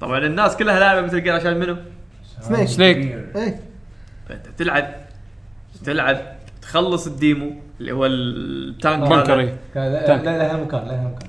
طبعا الناس كلها لاعبه مثل جير عشان منو؟ سنيك سنيك إيه فأنت تلعب تلعب تخلص الديمو اللي هو التانك بنكر هذا. إيه. كان لا. لا لا مكان لا مكان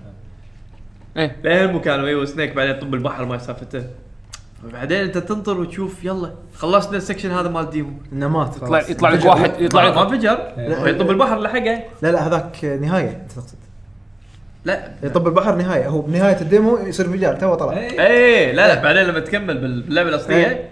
إيه لين المكان أيوه سنيك بعدين طب البحر ما سالفته وبعدين انت تنطر وتشوف يلا خلصنا السكشن هذا مال الديمو النمات يطلع خلاص. يطلع لك. واحد يطلع ما ما لك انفجر لا. يطب البحر لحقه لا لا هذاك نهاية انت تقصد لا يطب البحر نهاية هو بنهاية ال demo يصير انفجار تو طلع إيه. إيه لا لا بعدين لما تكمل بال- باللعبة الأصلية إيه.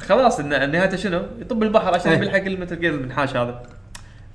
خلاص إن- نهايته شنو؟ يطب البحر عشان إيه. يلحق ال Metal Gear المنحاش هذا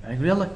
بعدين يقول يلا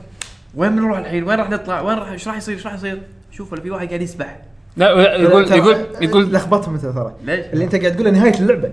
وين بنروح الحين؟ وين راح نطلع؟ وين راح إيش راح يصير؟ إيش راح يصير؟ شوف في واحد قاعد يسبح لا يقول ترى- يقول يقول لخبطتهم انت ترى. ليش؟ اللي انت قاعد تقوله نهاية اللعبة.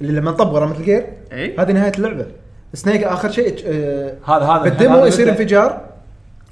اللي لما نطب ورا Metal Gear اي هذه نهاية اللعبة. Snake آخر شيء آه، هذا هذا بال demo هذا يصير متى- انفجار.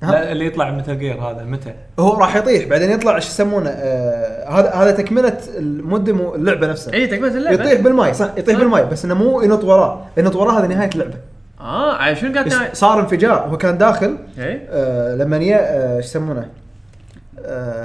ها؟ لا اللي يطلع مثل جير هذا متى؟ هو راح يطيح بعدين يطلع إيش يسمونه آه هذا هذا تكملة المدة اللعبة نفسها. اي تكملة اللعبة. يطيح بالماي صح يطيح آه. بالماي بس إنه مو ينط وراه. ينط وراه هذه نهاية اللعبة. آه عاد شنو قاعد بس؟ صار انفجار هو كان داخل اي آه لما يا آه، إيش يسمونه؟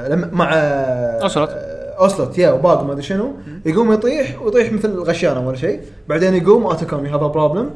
لما مع آه أوسلوت. آه أوسلوت يا وباق ما أدري شنو. يقوم يطيح ويطيح مثل غشانه ولا شيء. بعدين يقوم اوتوكوم هذا بروبلم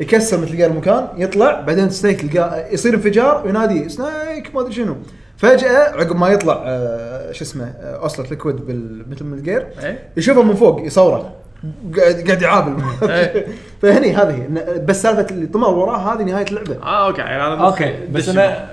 يكسر مثل قال المكان يطلع. بعدين سنيك تلقاه يصير انفجار وينادي سنيك ما أدري شنو. فجأة عقب ما يطلع آه شو اسمه آه أوسلوت ليكويد مثل مثل جير اي يشوفه من فوق يصوره. قاعد قاعد يعابل. إيه. فهني هذه بس سالفة اللي طمر وراه هذه نهاية اللعبة. آه أوكي. يعني أنا أوكي بس أنا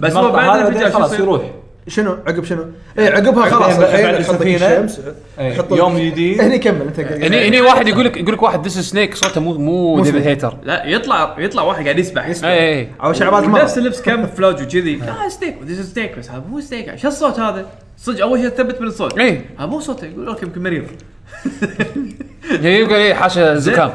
بس هو بعد الانفجار خلاص؟ يروح. شنو؟ عقب شنو؟ اي عقبها خلاص الحين. الشمس. إيه، يوم جديد. هني كمل أنت قاعد- هني هني واحد يقول لك يقول لك واحد ذيس سنيك صوته مو مو Snake. هيتر. لا يطلع يطلع واحد قاعد يسبح. يسبح. اي اي أو شعبات نفس اللبس كان فلاج وكذي. آه ستيك ذيس ستيك بس هذا مو ستيك شو الصوت هذا؟ صدق أول شيء ثبت من الصوت. اي هذا مو صوته. يقول أوكي يمكن مريض. يقول اي حاشا زكام.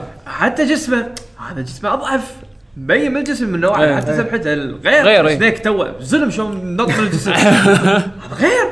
حتى جسمه هذا جسمه أضعف. مبين من الجسم من نوعه إيه. حتى سبحته غير غير، إيه. سنيك تو زلم شلون نط من الجسم هذا غير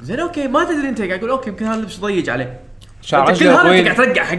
زين okay ما تدري أنت قاعد تقول okay يمكن هذا اللبس ضيق عليه شعر كل هذا أنت قاعد ترقع حق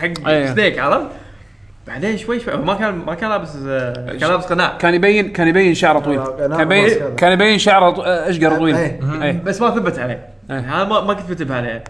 حق أيه. سنيك عرفت؟ بعدين شوي شوي ما كان ما كان لابس آه، كان لابس قناع كان يبين كان يبين شعره طويل آه، كان يبين. كان يبين شعره ط- أشقر طويل إيه. بس ما ثبت عليه إيه. هذا ما, ما كنت منتبه عليه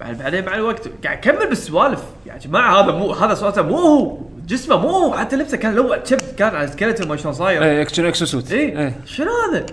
بعدين مع الوقت قاعد كمل بالسوالف. يا جماعة هذا مو هذا صوته مو هو جسمه مو هو. حتى لبسه كان لو شب كان على skeleton ما شلون صاير. إيه action exo suit. إيه. شنو هذا؟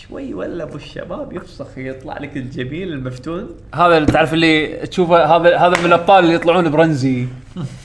شوي ولا أبو الشباب يفسخ يطلع لك الجميل المفتون. هذا اللي تعرف اللي تشوفه هذا هذا من الأبطال اللي يطلعون برنزي.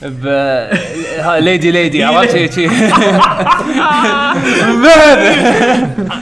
ب ها- ليدي ليدي عرفت شي- شي.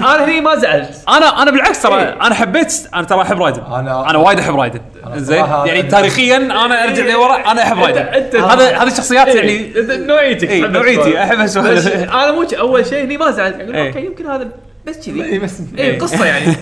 أنا هني ما زعلت. أنا أنا بالعكس ترى أنا حبيت أنا ترى أحب رايدن. أنا- أنا وايد أحب رايدن. زين؟ يعني تاريخيا أنا أرجع لورا أنا أحب رايدن. هذا هذه الشخصيات يعني يعني نوعيتك. إيه، نوعيتي،. بس أنا مو أول شيء هني ما زعلت. أقول إيه. okay يمكن هذا بس كذي. إيه، بس- اي إيه. قصة يعني.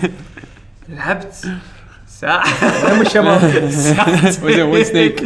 لعبت ساعة. أم الشباب. وين سنيك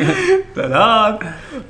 ثلاث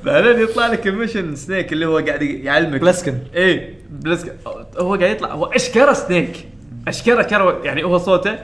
بعدين يطلع لك ال mission سنيك اللي هو قاعد يعلمك. بلسكن. اي بلسكن. هو قاعد يطلع. هو أشكره سنيك. أشكره كره يعني هو صوته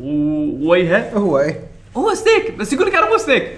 ووجهه هو إيه. هو سنيك. بس يقول لك أنا مو سنيك.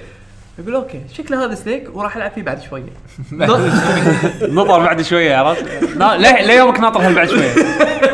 يقول okay شكله هذا سنيك وراح العب فيه بعد شوية. نطر بعد شوية عرفت؟ ليه ليه يومك ناطر هل بعد شوية.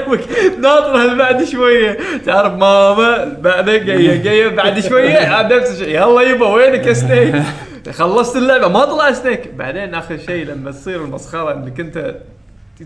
ناطر بعد شوية. تعرف ماما بعدين جاية جاية بعد شوية عاد نفس الشيء. يلا يبا وينك يا سنيك؟ خلصت اللعبة ما طلع سنيك. بعدين آخر شيء لما تصير المسخرة إنك أنت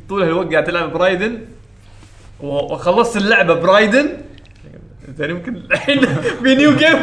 طول الوقت قاعد تلعب برايدن وخلصت اللعبة برايدن. زين يمكن الحين في new game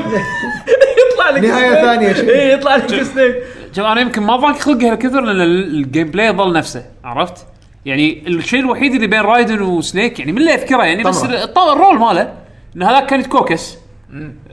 يطلع لك. ثانية شيء. اي يطلع لك سنيك شوف أنا يمكن ما ضاق خلقي هالكثر لأن ال- ال gameplay ظل نفسه عرفت؟ يعني الشيء الوحيد اللي بين رايدن وسنيك يعني من اللي أذكره يعني بس ال role ماله إن هذاك كان يتكوكس.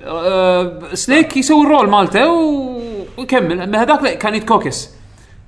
آه سنيك يسوي ال role مالته و... ويكمل أما هذاك لا كان يتكوكس.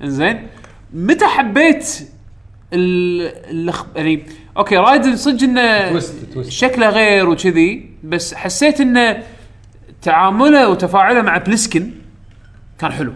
إنزين؟ متى حبيت ال... الخ... يعني okay رايدن صدق إنه شكله غير وكذي بس حسيت إنه تعامله وتفاعله مع بلسكن كان حلو.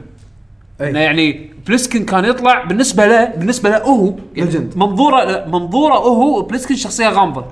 أي. إنه يعني بلسكن كان يطلع بالنسبة له بالنسبة له هو يعني legend. منظوره لا، منظوره هو بلسكن شخصية غامضة.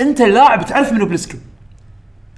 أنت اللاعب تعرف منه بلسكن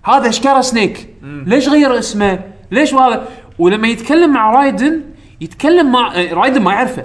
هذا اشكره سنيك. ليش غير اسمه؟ ليش وهذا ولما يتكلم مع رايدن يتكلم مع آه، رايدن ما يعرفه.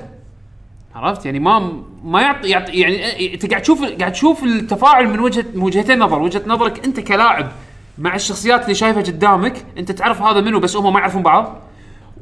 عرفت؟ يعني ما ما يعطي, يعطي يعني آه، إنت قاعد تشوف قاعد تشوف التفاعل من وجهة من وجهتين نظر. وجهة نظرك أنت كلاعب مع الشخصيات اللي شايفها قدامك انت تعرف هذا منه بس هم ما يعرفون بعض.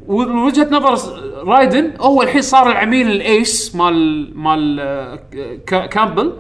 ووجهه نظر س- رايدن هو الحين صار العميل ال ace مال مال آه، كامبل.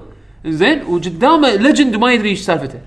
زين وقدامه legend وما يدري إيش سالفته.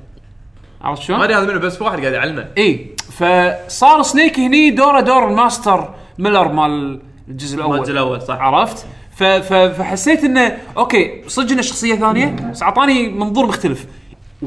عرفت شلون؟ ما أدري هذا منه بس واحد قاعد يعلمه. إي فصار سنيك هني دوره دور الماستر ميلر مال الجزء الأول. الجزء الأول، صح. عرفت؟ فحسيت إنه okay صدق إنه شخصية ثانية بس أعطاني منظور مختلف.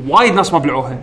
وايد ناس ما بلعوها.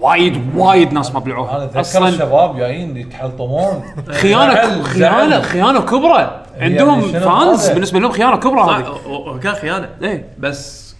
وايد وايد ناس ما أنا بلعوها أتذكر أصلا الشباب جايين يتحلطمون. خيانه خيانه. خيانة كبرى. عندهم يعني شنو fans؟ بالنسبة لهم خيانة كبرى هذه. كان خيانة. إيه. بس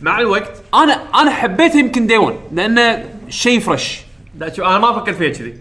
مع الوقت أنا أنا حبيته يمكن day 1 لأنه شيء fresh لا شوف أنا ما أفكر فيها كذي.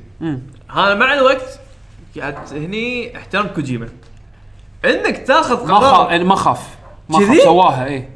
هذا مع الوقت قاعد هني أحترم كوجيما. إنك تاخذ ما خاف قرار. ما خاف. ما خاف؟ سواها إيه.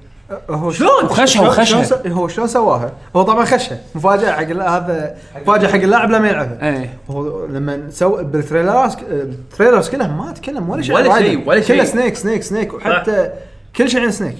هو شلون؟ وخشها شلون- وخشها. شلون هو شلون سواها؟ هو طبعا خشها مفاجأة حق هذا مفاجأة حق اللاعب لما يلعبها إيه هو لما سوى بالتريلرات ال trailers كلها ما تكلم ولا شيء ولا عن شيء، رايدن. ولا شيء. كله سنيك سنيك سنيك وحتى كل شيء عن سنيك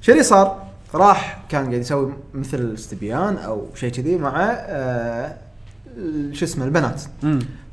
شو اللي صار؟ راح كان قاعد يسوي مثل استبيان أو شيء كذي مع آه ال- شو اسمه البنات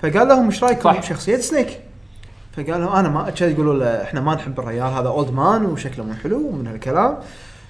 فقال لهم إيش رأيكم صح. بشخصية سنيك؟ فقال لهم أنا ما كان يقولوا له إحنا ما نحب الرجال هذا old man وشكله مو حلو ومن هالكلام.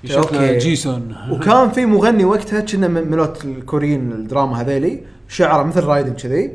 شكله جيسون. وكان في مغني وقتها كنا من ملوت الكوريين الدراما هذيلي شعره مثل رايدن كذي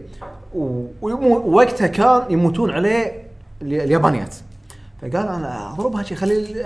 ووقتها كان يموتون عليه ال- اليابانيات. فقال أنا اضربها شي خلي ال-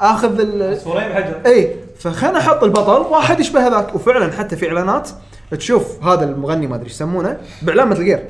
آخذ العصفورين بحجر إي فخلنا أحط البطل واحد يشبه هذاك. وفعلا حتى في إعلانات تشوف هذا المغني ما أدري إيش يسمونه بإعلان مثل جير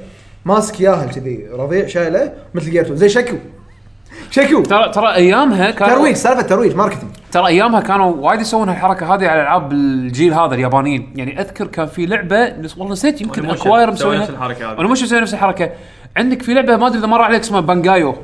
ماسك ياهل كذي رضيع شايله مثل جير زي شكو؟ شكو؟ ترى ترى أيامها كانوا ترويج سالفة ترويج marketing. ترى أيامها كانوا وايد يسوون هالحركة هذه على ألعاب الجيل هذا اليابانيين. يعني أذكر كان في لعبة نس- والله نسيت يمكن أكواير مسويها نفس الحركة هذه. مش مسوي نفس الحركة. عندك في لعبة ما أدري إذا مر عليك اسمها بانجايو.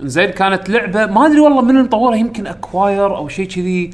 زين كانت لعبة ما أدري والله من اللي مطورها يمكن أكواير أو شيء كذي.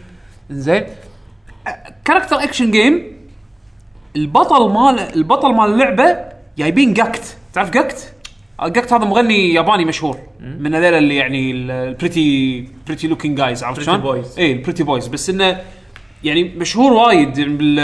زين. character action game البطل مال البطل مال اللعبة جايبين Gackt تعرف Gackt؟ Gackt هذا مغني ياباني مشهور من هذول اللي يعني ال pretty pretty looking guys عرفت شلون؟ boys. اي ال pretty boys بس إنه يعني مشهور وايد بال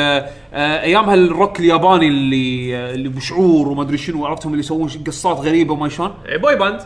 آه، ايامها الروك الياباني اللي آه، اللي بشعور وما أدري شنو عرفتهم اللي يسوون قصات غريبة وما شلون إيه، boy band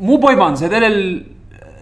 مو boy bands هذول ال-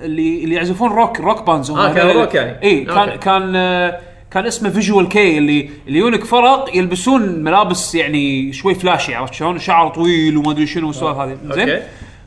اللي اللي يعزفون rock rock bands هم آه، كان روك يعني. اي كان okay. كان آه، كان اسمه visual kei اللي اللي يونك فرق يلبسون ملابس يعني شوي flashy عرفت شلون؟ شعر طويل وما أدري شنو والسوالف هذه. زين.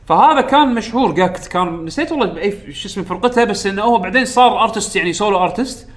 فهذا كان مشهور Gackt. كان نسيت والله باي شو اسم فرقته بس إنه هو بعدين صار artist يعني solo artist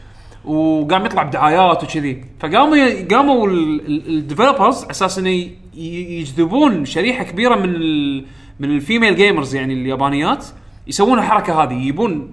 وقام يطلع بدعايات وكذي. فقاموا قاموا ال developers على أساس إنه يجذبون شريحة كبيرة من ال من ال female gamers يعني اليابانيات يسوون الحركة هذه يجيبون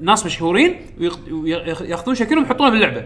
ناس مشهورين ويخ- ويخ- ياخذون شكلهم يحطونه باللعبه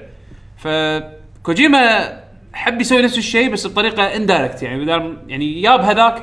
فكوجيما حب يسوي نفس الشيء بس بطريقة indirect يعني يعني جاب هذاك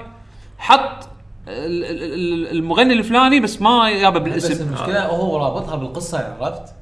حط ال- ال- ال- المغني الفلاني بس ما جابه بس بالاسم. المشكلة هو رابطها بالقصة يعني عرفت؟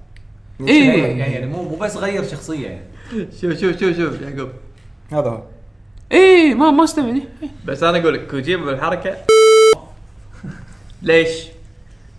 اي يعني يعني مو مو بس غير شخصية يعني. شوف شوف شوف شوف يعقوب. هذا هو. اي ما ما استبعد بس أنا أقول لك كوجيما بالحركة ليش؟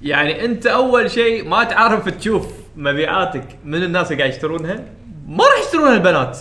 يعني انت اول شيء ما تعرف تشوف مبيعاتك من الناس اللي قاعد يشترونها ما راح يشترونها البنات.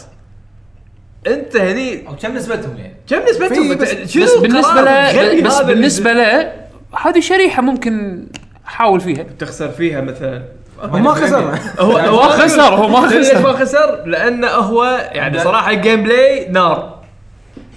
انت هني أو كم نسبتهم يعني؟ كم نسبتهم؟ بس- شنو بس بالنسبة له بس بالنسبة له هذه شريحة ممكن أحاول فيها. تخسر فيها مثلا. هو ما خسر. هو هو خسر، هو ما خسر. ليش ما خسر؟ لأنه هو يعني صراحة ال gameplay نار.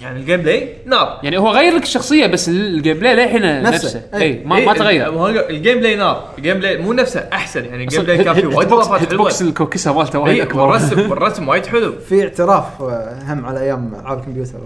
يعني ال gameplay نار يعني هو غير لك الشخصية بس ال gameplay للحين نفسه. نفسه. اي ما, إيه، ما تغير. هو ال gameplay نار ال gameplay مو نفسه أحسن. يعني ال gameplay كان فيه وايد اضافات بوكس الكوكسة مالته وايد إيه، أكبر. والرسم والرسم وايد حلو. في اعتراف آه، هم على أيام ألعاب الكمبيوتر.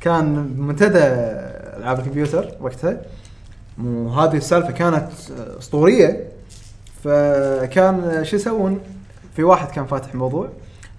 كان منتدى ألعاب الكمبيوتر وقتها. وهذه السالفة كانت آه، أسطورية. فكان آه، شو يسوون؟ في واحد كان فاتح موضوع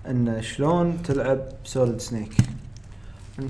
إن شلون تلعب سوليد سنيك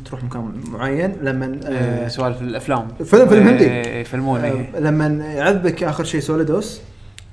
تروح مكان معين لما آه، إيه، سوالف الأفلام. فيلم- فيلم هندي. إيه، فيلمون آه، إيه. لما يعذبك آخر شيء سوليدوس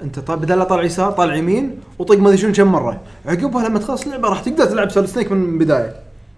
أنت طالع بدل لا طالع يسار طالع يمين وطق ما أدري شنو كم مرة. عقبها لما تخلص اللعبه راح تقدر تلعب سوليد سنيك من البداية.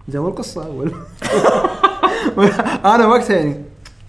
زين والقصة وال... أنا وقتها يعني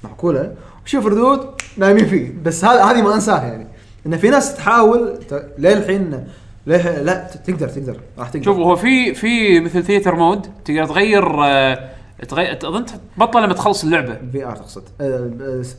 معقولة؟ وشوف ردود نايمين فيه. بس هذه ما أنساها يعني. إن في ناس تحاول. للحين ليه لا تقدر تقدر راح تقدر. شوف هو في في مثل theater mode تقدر تغير آه، تغير أظن تبطل لما تخلص اللعبة. VR تقصد.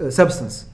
Substance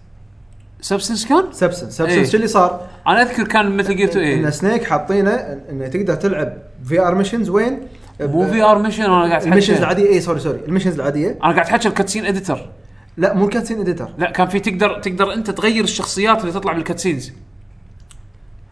Substance كان؟ Substance. Substance شو اللي صار؟ أنا أذكر كان مثل Gear 2 إن سنيك حاطينه انه تقدر تلعب VR missions وين؟ مو VR mission أنا قاعد ال missions العادية. اي sorry sorry ال missions العادية. أنا قاعد احكي ب cutscene editor لا مو cutscene editor لا كان في تقدر تقدر أنت تغير الشخصيات اللي تطلع بال cutscenes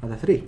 هذا 3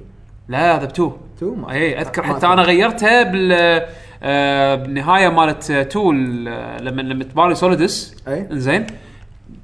لا هذا ب2 2 ما اي أذكر حتى. أنا غيرتها بال آه، بالنهاية مالت 2 لما لما تباري سوليدوس أي. زين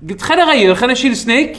قلت خليني أغير خليني أشيل سنيك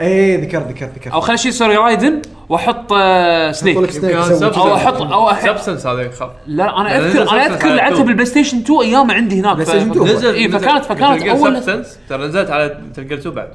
أي ذكرت ذكرت ذكرت أو خليني أشيل سوري رايدن وأحط آه، سنيك. أو أحط أو أح- سبستنس هذا يخاف. لا أنا اذكر أنا أذكر لعبتها 2. بالبلاي ستيشن 2 أيام عندي هناك. بلاي ستيشن 2. نزل اي فكانت فكانت اول سبستنس ترى نزلت على تلقى 2 بعد.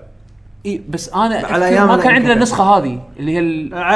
اي بس أنا على ما أنا كان عندنا. النسخة هذه اللي هي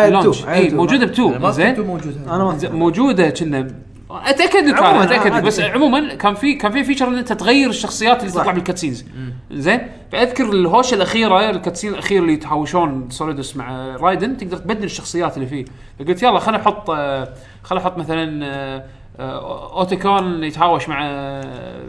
اللونش اي. موجودة ب ما 2 زين زين موجود أنا. موجودة كنا أتأكد لك أنا أتأكد لك. بس عموما كان في كان في فيتشر إن أنت تغير الشخصيات اللي. تطلع بالكاتسينز زين؟ فأذكر الهوشة الأخيرة ال cutscene الأخير اللي يتهاوشون سوليدوس مع رايدن تقدر تبدل الشخصيات اللي فيه. فقلت يلا خليني أحط آه، خليني أحط مثلا آه، آه، اوتيكون يتهاوش مع آه،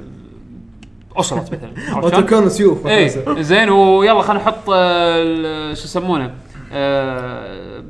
اوسلوت مثلا؟ اوتيكون سيوف اي زين ويلا خلينا نحط آه، شو يسمونه؟ آه،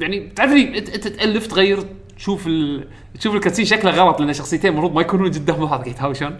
يعني تعرف لي أنت تألف تغير تشوف ال... تشوف ال cutscene شكله غلط لأن شخصيتين المفروض ما يكونون قدام بعض قاعد يتهاوشون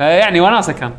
آه، يعني وناسة كان.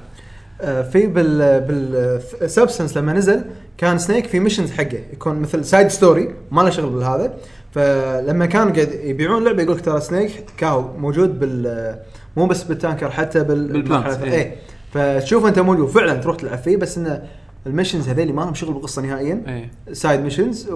آه، في بال بال Substance لما نزل كان سنيك في missions حقه. يكون مثل side story ما له شغل بالهذا. فلما كان قاعد يبيعون لعبة يقول لك ترى سنيك كاو موجود بال مو بس بال Tanker حتى بال بال Plant، بالمرحلة- إيه. إيه. فتشوف انت موجود. فعلا تروح تلعب فيه بس انه ال missions هذيلي ما لهم شغل بالقصة نهائيا. إيه. side missions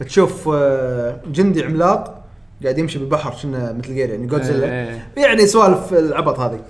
وتشوف آه، جندي عملاق. قاعد يمشي بالبحر كنا مثل غير يعني جودزيلا إيه. يعني سوالف العبط هذه.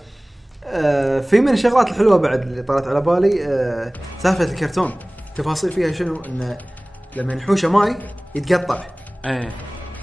آه في من الشغلات الحلوة بعد اللي طلعت على بالي آه سالفة الكرتون. تفاصيل فيها شنو؟ انه لما يحوشه ماي يتقطع. إيه.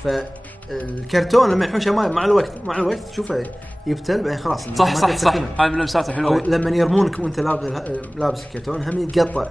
فالكرتون لما يحوشه ماي مع الوقت مع الوقت تشوفه يبتل بعدين خلاص صح صح صح. هاي من اللمسات أو الحلوه لما يرمونك وأنت لابس لابس الكرتون هم يتقطع.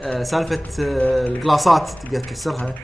آه سالفة آه الجلاسات تقدر تكسرها.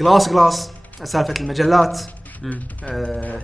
glass glass. سالفة المجلات. آه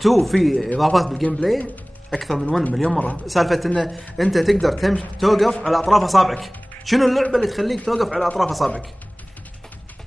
2 في إضافات بال gameplay أكثر من 1 مليون مرة. سالفة انه أنت تقدر تمشي توقف على اطراف اصابعك شنو اللعبة اللي تخليك توقف على اطراف اصابعك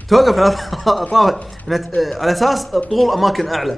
توقف على اطراف آه، على أساس طول أماكن أعلى.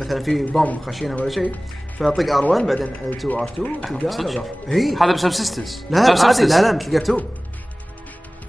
مثلا في بوم خشينة ولا شيء. فطق R1 بعدين L2 R2 تلقاه إي. هذا ب Substance لا عادي لا لا مثل Gear 2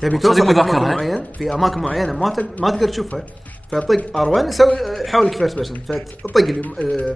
تبي توصل مكان؟ معين في أماكن معينة ما ما تقدر تشوفها. فطق R1 يسوي يحول لك first person فتطق اليم- آه،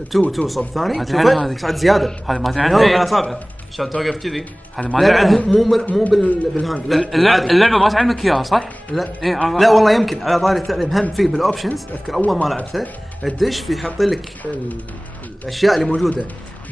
2 2 صوب ثاني هذه. صعد زيادة. هذا ما ادري عنها على اصابعه عشان توقف كذي؟ هذا ما ادري لا عنها مو مو مو بال- بالهاند لا اللعبة ما تعلمك إياها صح؟ لا. إيه، لا والله يمكن. على طاري التعليم هم في بال options أذكر أول ما لعبتها الدش في حاطين لك ال- الأشياء اللي موجودة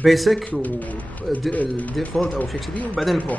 basic وال default أو شيء كذي وبعدين ال pro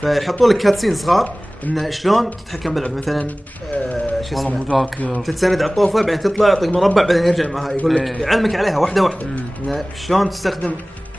فيحطوا لك cutscene صغار إنه شلون تتحكم باللعبه مثلا آه شو والله اسمه؟ مو ذاكر تتسند على الطوفة بعدين تطلع طق مربع بعدين يرجع معها. يقول لك إيه. يعلمك عليها واحدة واحدة. إنه شلون تستخدم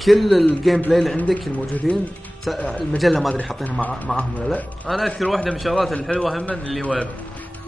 كل ال gameplay اللي عندك الموجودين. س- المجلة ما أدري حاطينها مع معاهم ولا لا. أنا أذكر واحدة من الشغلات الحلوة هم اللي هو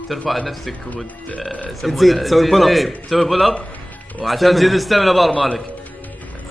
ترفع نفسك وت يسمونه- تزيد، تسوي pull ups. إيه، تسوي pull up وعشان. تزيد ال stamina bar مالك.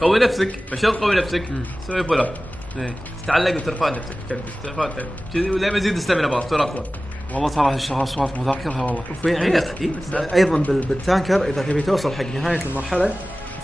قوي نفسك. فشلون تقوي نفسك؟ تسوي pull up إيه. تتعلق وترفع نفسك تكبس ترفع تكبس. كذي ولين ما يزيد ال stamina bar تصير اقوى والله ترى هالشغلات سوالف مذاكرها والله وفي قديمة السالفة. أيضا بال- بال Tanker إذا تبي توصل حق نهاية المرحلة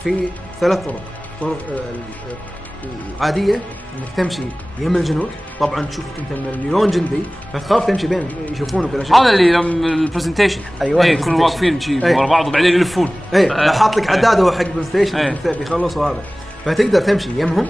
في ثلاث طرق طرق آه، ال- العاديه إنك تمشي يم الجنود طبعا تشوفك أنت مليون جندي فتخاف تمشي بين يشوفونك ولا شيء هذا اللي لما ال presentation أيوة، إيه كلهم. واقفين شي أي. ورا بعض وبعدين يلفون إيه لا حاط لك عداد هو حق presentation إيه. مثل بيخلص وهذا فتقدر تمشي يمهم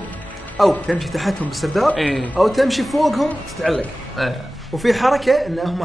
أو تمشي تحتهم بالسرداب إيه. أو تمشي فوقهم تتعلق إيه. وفي حركة إن هم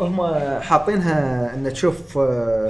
هم حاطينها إن تشوف آه،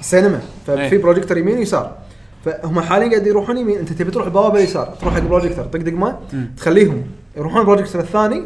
سينما ففي إيه. بروجيكتور يمين ويسار فهم حاليا قاعد يروحون يمين أنت تبي تروح البوابه اليسار تروح حق البروجيكتور طق دقمه تخليهم يروحون البروجيكتور الثاني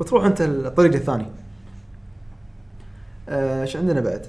وتروح أنت الطريق الثاني. آه، إيش عندنا بعد؟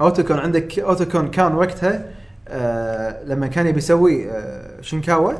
Otacon عندك Otacon كان وقتها آه لما كان يبي يسوي آه شينكاوا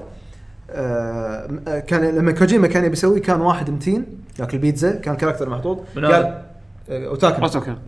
آه كان لما كوجيما كان يبي يسوي كان واحد متين ياكل بيتزا كان character محطوط. من قال؟ آه، Otacon.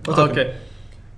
okay.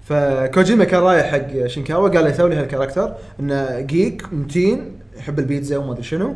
فكوجيما كان رايح حق شينكاوا قال له سوي لي هال character انه geek متين يحب البيتزا وما أدري شنو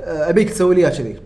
آه، أبيك تسوي لي اياه كذي.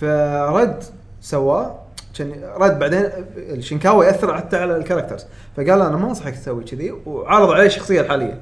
فرد سواه كان رد بعدين الشينكاوا يأثر حتى على ال characters. فقال له أنا ما أنصحك تسوي كذي وعرض عليه الشخصيه الحالية.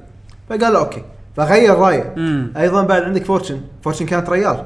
فقال له okay. فغير رأيه. أيضا بعد عندك Fortune. Fortune كانت ريال.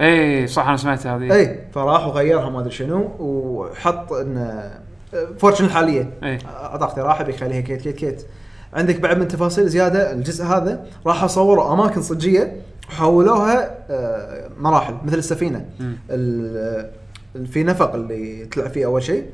إي صح أنا سمعت هذه. إي فراح وغيرها ما أدري شنو وحط إن Fortune الحالية. إيه. اعطى اقتراح بيخليها كيت كيت كيت. عندك بعد من تفاصيل زيادة الجزء هذا راح صوروا أماكن صجية وحولوها آه، مراحل مثل السفينة. ال- ال- في نفق اللي تلعب فيه أول شيء.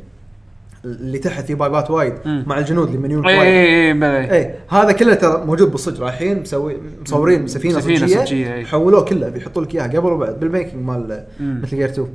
اللي تحت فيه بايبات وايد مم. مع الجنود اللي مليون اي وايد اي اي. اي هذا كله ترى موجود بالصج رايحين مسوي مصورين سفينة, سفينة صجية, صجية، إي. حولوه كله بيحطوا لك إياها قبل وبعد بال making مال. Metal Gear 2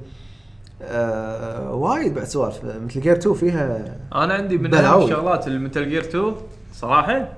آه وايد بعد سوالف Metal Gear 2 فيها أنا عندي من. أهم الشغلات ال Metal Gear 2 صراحة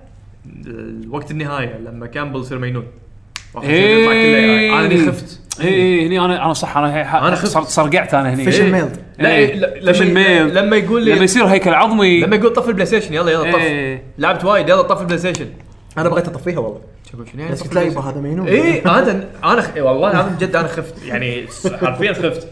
وقت النهاية لما Campbell يصير مينون اي أنا هني خفت اي اي هني أنا أنا صح أنا أنا أنا خفت. صرت صرقعت أنا هني. فيش إيه. ميلد. لا إيه. لا، فيش لما يقول لي لما يصير هيكل عظمي لما يقول طف ال PlayStation يلا يلا طف. إيه. لعبت وايد يلا طف ال PlayStation أنا بغيت أطفيها والله. شوف شنو يعني بس قلت لا يبا؟ هذا مينون اي أنا أنا خ... والله العظيم جد أنا خفت. يعني حرفيا خفت.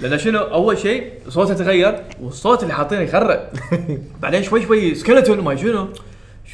لأن شنو؟ أول شيء صوته تغير والصوت اللي حاطينه يخرع بعدين شوي شوي skeleton ما شنو.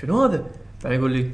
شنو هذا؟ بعدين يقول لي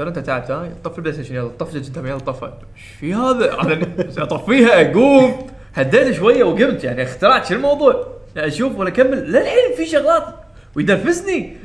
ترى انت تعبت ها طف ال PlayStation يلا طف قدام يلا طفى. إيش في هذا؟ أنا أطفيها أقوم. هديت شوية وقمت يعني اخترعت شو الموضوع. أشوف ولا أكمل. للحين في شغلات ويدرفسني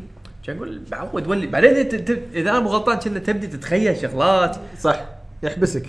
كان أقول؟ بعود ولي. بعدين انت اذا أنا مو غلطان كنا تبدي تتخيل شغلات. صح. يحبسك.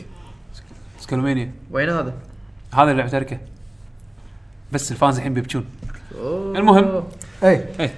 Skullomania وين هذا؟ هذا اللي تركه بس ال fans الحين بيبكون. المهم. اي إيه.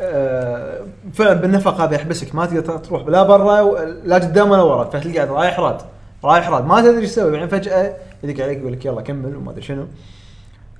آه فعلا بالنفق هذا يحبسك ما تقدر تروح لا برا لا قدام ولا ورا فتلقى رايح راد رايح راد ما تدري إيش تسوي بعدين فجأة يدق عليك يقول لك يلا كمل وما أدري شنو.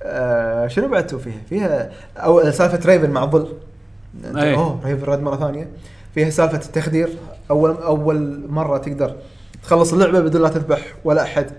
آه شنو بعد تو فيها؟ فيها أو سالفة Raven مع الظل أنت- أي. أوه Raven رد مرة ثانية. فيها سالفة التخدير. اول أول مرة تقدر تخلص اللعبة بدون لا تذبح ولا أحد.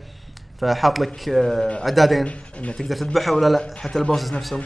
فحاط لك آه عدادين انه تقدر تذبحه ولا لا حتى ال bosses نفسهم.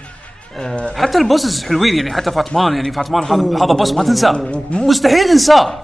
آه حتى ال bosses حلوين يعني حتى Fatman يعني Fatman هذا. هذا boss ما تنساه. مستحيل تنساه.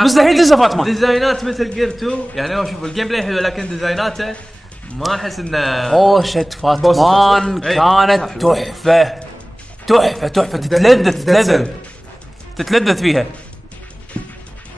مستحيل تنسى Fatman. ديزاينات Metal Gear 2 يعني هو شوف ال gameplay حلو لكن ديزايناته ما أحس إنه هوشة Fatman إيه. كانت تحفة. تحفة تحفة. تتلذذ تتلذذ. تتلذذ فيها.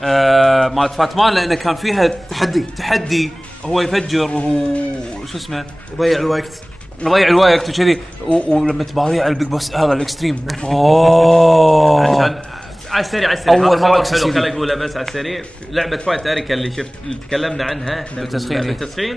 آه مالت Fatman لأنه كان فيها تحدي. تحدي هو يفجر وهو شو اسمه؟ يضيع الوقت. يضيع الوقت وكذي ولما تباريه على ال Big Boss هذا ال extreme. أوه. عشان على السريع على السريع. خبر أكسس حلو. خليني اقولها بس على السريع. لعبة Fight Arika اللي شفت اللي تكلمنا عنها إحنا بالتسخين، إيه. بالتسخين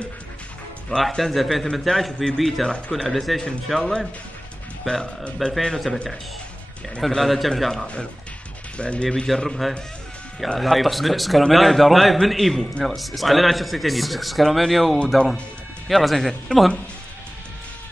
راح تنزل 2018 وفي بيتا راح تكون على PlayStation إن شاء الله ب 2017 يعني خلال كم شهر هذا. فاللي يبي يجربها live سك- من- Skullomania live- ودارون. live من EVO واعلن عن شخصيتين س- جديده Skullomania ودارون يلا زين زين. المهم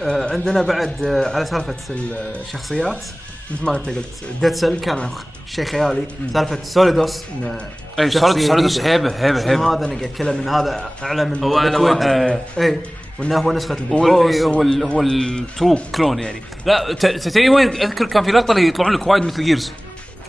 عندنا بعد آه، على سالفة الشخصيات مثل ما انت قلت Dead Cell كان شيء خيالي. سالفة Solidus انه أي Solidus. هيبه هيبه هيبة. هذا؟ أنا قاعد أتكلم إن هذا أعلى من هو Liquid. واحد. آه، اي وإنه هو نسخة ال Big هو ال- هو ال- هو ال true clone يعني. لا ت- تدري وين؟ أذكر كان في لقطة اللي يطلعون لك وايد Metal Gears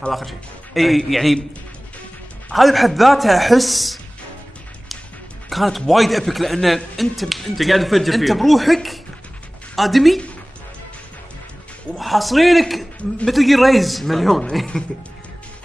على آخر شيء. إي يعني هذه بحد ذاتها أحس كانت وايد ابيك لأن انت انت أنت قاعد تفجر أنت. بروحك آدمي؟ وحاصرينك Metal Gear Rays. مليون.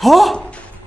ها؟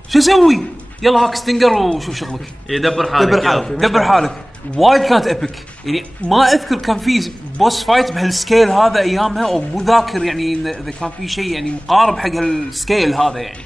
شو أسوي؟ يلا هاك stinger وشوف شغلك. يدبر حالك دبر يلا. حالك. دبر حالك. وايد كانت ابيك يعني ما أذكر كان في boss fight بهال scale هذا أيامها أو مو ذاكر يعني إذا كان في شيء يعني مقارب حق هال scale هذا يعني.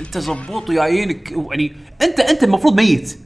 أنت زبوط وجايينك يعني انت أنت المفروض ميت.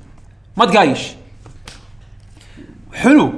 ما تقايش. حلو.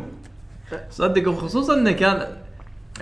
صدق وخصوصا إنه كان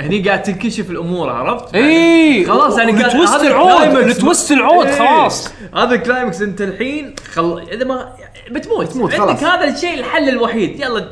هني قاعد تنكشف الأمور عرفت؟ إي. خلاص يعني قاعد- ال twist العود. ال twist العود. خلاص. هذا ال climax أنت الحين خل... إذا ما بتموت. بتموت عندك خلاص. هذا الشيء الحل الوحيد. يلا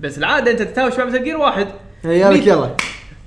بس العادة أنت تتهاوش مع مثل جير واحد. ميت. يلا.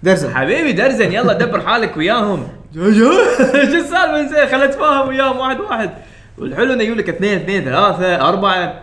درزن. حبيبي درزن. يلا دبر حالك وياهم. شو السالفة؟ زين خليت فاهم وياهم. واحد واحد. والحلو إنه يقول لك اثنين اثنين ثلاثة أربعة.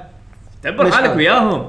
دبر حالك؟ وياهم.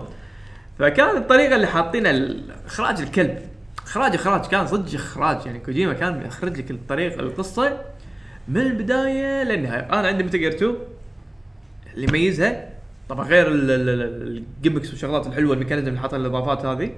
فكان الطريقة اللي حاطينها إخراج الكلب. إخراج إخراج. كان صدق إخراج. يعني كوجيما كان يخرج لك الطريقة القصة من البداية للنهاية. أنا عندي Metal Gear 2 اللي يميزها. طبعا غير ال- ال- ال- ال gimmicks والشغلات الحلوة الميكانيزم اللي حاطين الإضافات هذه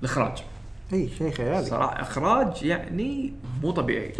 الإخراج. إي شيء خيالي. صراحة إخراج يعني مو طبيعي.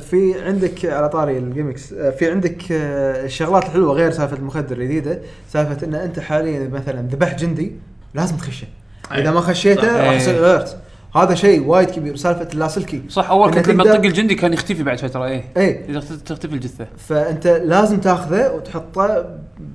في عندك على طاري ال gimmicks في عندك آه، الشغلات الحلوة غير سالفة المخدر الجديدة. سالفة إن أنت حاليا مثلا ذبحت جندي. لازم تخشه إذا ما خشيته. راح يصير. alert هذا شيء وايد كبير سالفه اللاسلكي. صح أول كنت لما تطق الجندي كان يختفي بعد فترة إيه. إيه. إذا تختفي الجثة. فأنت لازم تاخذه وتحطه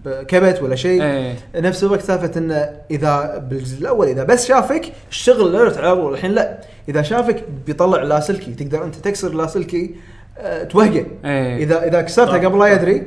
بكبت ولا شيء. إيه. نفس الوقت سالفة إنه إذا بالجزء الأول إذا بس شافك اشتغل اليرت على طول الحين لا. إذا شافك بيطلع لاسلكي تقدر أنت تكسر لاسلكي أه توهقه. إيه. اذا إذا كسرته. قبل لا يدري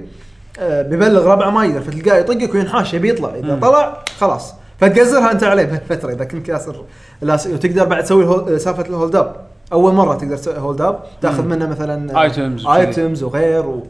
أه بيبلغ ربعه ما يقدر فتلقاه يطقك وينحاش يبي يطلع. إذا طلع خلاص. فتقزرها أنت عليه بهالفتره إذا كنت كاسر وتقدر بعد تسوي سالفة ال hold up. أول مرة تقدر تسوي hold up تاخذ منه مثلا Items وشذي. items وغير و...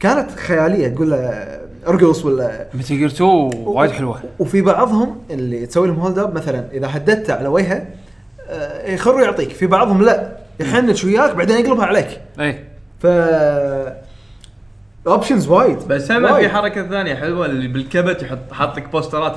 كانت خيالية تقول له أرقص ولا Metal Gear 2 وايد حلوة. وفي بعضهم اللي تسوي لهم hold up مثلا إذا هددته على وجهه آه، يخر يعطيك. في بعضهم لا يحنش وياك بعدين يقلبها عليك. إيه. ف options وايد بس هم. في حركة ثانية حلوة اللي بالكبت يحط حاط لك بوسترات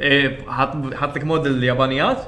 إيه حاط حاط لك موديل اليابانيات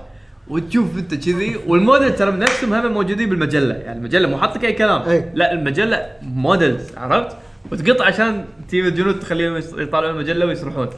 وتشوف انت كذي. والموديل ترى نفسهم هم موجودين بالمجلة. يعني المجلة مو حاط لك أي كلام. أي. لا المجلة models عرفت؟ وتقطع عشان تجيب الجنود تخليهم يطالعون المجلة ويسرحون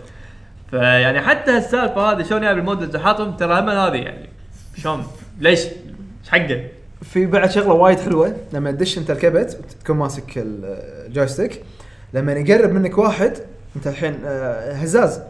فيعني حتى هالسالفة هذه شلون جايب ال models وحاطهم ترى هم هذه يعني. شلون؟ ليش؟ إيش حقه؟ في بعد شغلة وايد حلوة. لما تدش انت الكبت تكون ماسك ال joystick. لما يقرب منك واحد انت الحين آه، هزاز.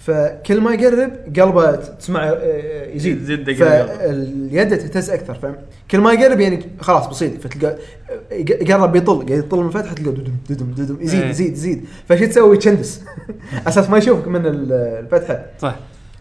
فكل ما يقرب قلبه تسمع آه، يزيد. يزيد قلبه. فاليد تهتز أكثر فاهم؟ كل ما يقرب يعني خلاص بصيد فتلقى آه، يقرب يطل قاعد يطل من الفتحه تلقى ددم ددم ددم يزيد إيه. يزيد يزيد. فشو تسوي؟ تشندس أساس ما يشوفك من ال- الفتحة. صح.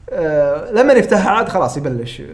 آه، لما يفتحها عاد خلاص يبلش آه،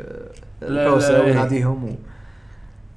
الحوسة إيه. ويناديهم و...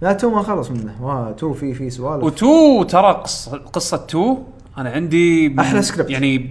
لا تو ما خلص منه. تو في في سوالف. وتو ترى قص- قصة تو أنا عندي أحلى سكريبت. يعني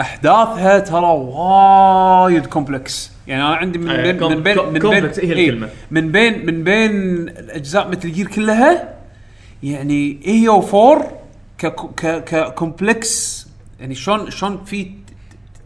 أحداثها ترى وايد complex يعني أنا عندي من أي، بين com- من بين كوم- من بين هي إيه،. من بين من بين الأجزاء Metal Gear كلها يعني اي أو 4 ك ك complex يعني شلون شلون في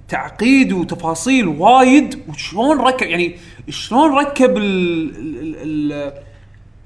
تعقيد وتفاصيل وايد وشلون ركب يعني شلون ركب ال ال ال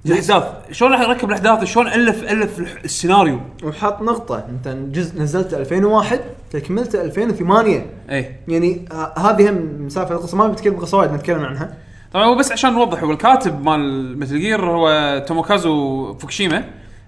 الاحداث شلون ركب الأحداث؟ شلون ألف ألف الح- السيناريو؟ وحط نقطة. أنت جزء نزلت 2001 تكملته 2008 إيه. يعني ه- هذه هم مسافة القصة ما بتكلم قصة وايد نتكلم عنها. طبعا هو بس عشان نوضح هو الكاتب مال Metal Gear هو توموكازو فوكوشيما.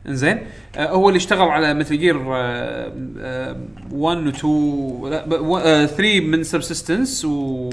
إنزين. آه هو اللي اشتغل على مثل جير آه آه 1 و 2 لا ب- و- آه 3 من Subsistence و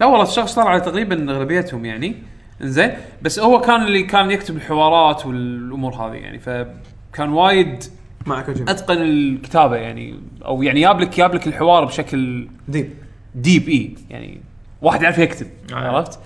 لا والله اشتغل اشتغل على تقريبا أغلبيتهم يعني. انزين بس هو كان اللي كان يكتب الحوارات والأمور هذه يعني فكان وايد مع كوجيما أتقن الكتابة يعني أو يعني جاب لك جاب لك الحوار بشكل deep deep إي يعني واحد يعرف يكتب آه. عرفت؟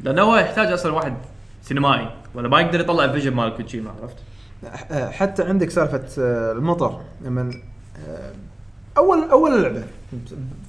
لأنه هو يحتاج أصلا واحد سينمائي ولا ما يقدر يطلع ال vision مال كوجيما عرفت؟ حتى عندك سالفة آه، المطر لما آه، اول أول لعبة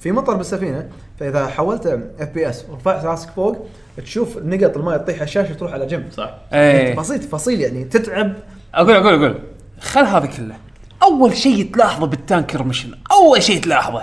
في مطر بالسفينة فإذا حولت FPS ورفعت راسك فوق تشوف نقط الماء تطيح على الشاشة تروح على جنب صح. إيه. تفاصيل تفاصيل يعني تتعب. أقول أقول أقول. خل هذا كله. أول شيء تلاحظه بال tanker mission أول شيء تلاحظه.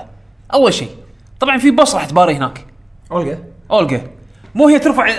أول شيء. طبعا في boss راح تباري هناك. اولجا اولجا مو هي ترفع إيه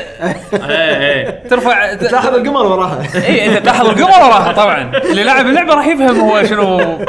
إيه. ترفع تلاحظ القمر وراها. اي إنت تلاحظ القمر وراها طبعا. اللي لعب اللعبة راح يفهم هو شنو. يعني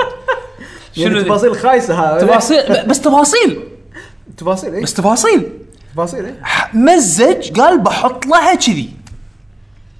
شنو تفاصيل خايسة هذا تفاصيل بس تفاصيل. تفاصيل اي بس تفاصيل. تفاصيل اي مزج قال بحط لها كذي.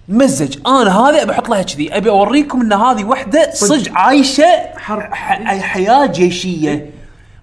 مزج. أنا هذا بحط لها كذي. أبي أوريكم إن هذه وحدة صج عايشة حرب. ح- حياة جيشية.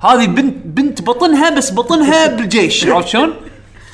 هذه بنت بنت بطنها بس بطنها بالجيش عرفت شلون؟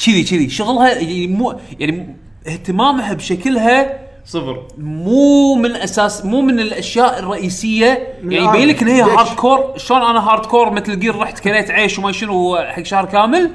كذي كذي. شغلها يعني مو يعني اهتمامها بشكلها صفر. مو من أساس مو من الأشياء الرئيسية. من يعني يبين لك إن هي. hardcore شلون أنا hardcore Metal Gear رحت كليت عيش وما شنو حق شهر كامل.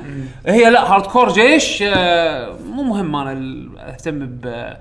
هي لا hardcore جيش. آه، مو مهم أنا ال- أهتم ب-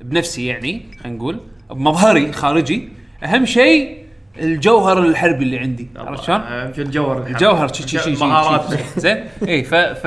بنفسي يعني خلينا نقول. بمظهري خارجي. أهم شيء الجوهر الحربي اللي عندي. عرفت شلون؟ آه، في الجوهر الجوهر شي شي شي مهارات. زين. اي ف ف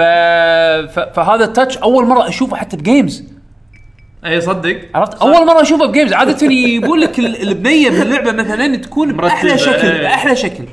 ف فهذا التاتش أول مرة أشوفه حتى بجيمز اي صدق. عرفت؟ أول مرة أشوفه بجيمز عاده يقول لك ال- البنيه باللعبه مثلا تكون بأحلى مرتبة، شكل إيه. بأحلى شكل.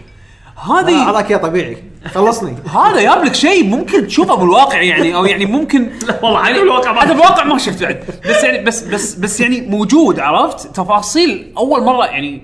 هذه هذاك يا طبيعي. خلصني. هذا جاب لك شيء ممكن تشوفه بالواقع يعني أو يعني ممكن والله حتى بالواقع ما حتى بالواقع ما شفت بعد. بس يعني بس بس بس يعني موجود عرفت؟ تفاصيل أول مرة يعني.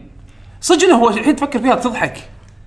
صدق هو الحين تفكر فيها تضحك.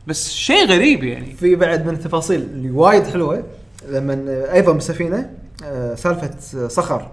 بس شيء غريب يعني. في بعد من التفاصيل اللي وايد حلوة لما أيضا بالسفينه آه، سالفة آه، صخر.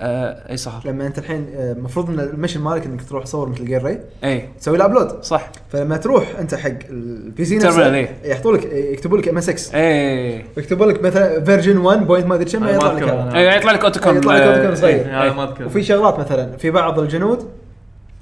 آه أي صح لما أنت الحين آه، المفروض إن ال mission مالك إنك تروح تصور Metal Gear Ray إي. تسوي له upload صح. فلما تروح أنت حق ال PC نفسه إيه. يحطوا لك يكتبوا لك MS 6 إي يكتبوا لك مثلا version 1 point ما أدري كم ما يطلع لك. إي يطلع لك أوتاكون يطلع لك أوتاكون صغير. وفي شغلات مثلا في بعض الجنود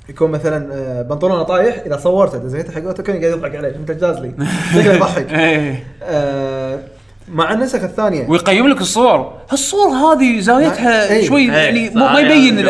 يكون مثلا آه، بنطلونه طايح إذا صورته دزيته حق أوتاكون قاعد يضحك عليك أنت جاز لي. شكله يضحك. إيه مع النسخ الثانية. ويقيم لك الصور. هالصور هذه زاويتها إيه. شوي إيه، يعني ما يبين.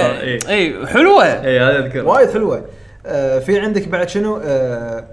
اي حلوة. اي هذا اذكر وايد حلوة. آه، في عندك بعد شنو؟ آه،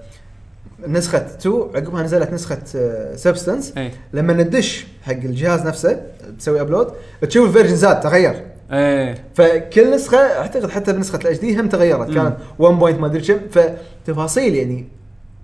نسخة 2 عقبها نزلت نسخة Substance إيه. لما ندش حق الجهاز نفسه تسوي upload تشوف ال version زاد تغير. إيه. فكل نسخة أعتقد حتى بنسخة الاتش دي هم تغيرت. كان 1 point ما أدري كم فتفاصيل يعني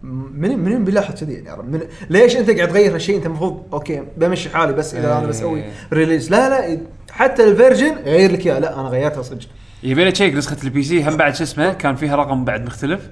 من من بيلاحظ كذي يعني؟ من ليش أنت قاعد تغير هالشيء أنت المفروض okay بمشي حالي بس اذا أنا بسوي إيه. release لا لا حتى الـ version يغير لك إياه. لا أنا غيرتها صدق. يبي لي check نسخة الـ PC هم بعد شو اسمه؟ كان فيها رقم بعد مختلف؟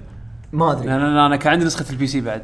ما أدري. لأن أنا كان عندي نسخة الـ PC بعد.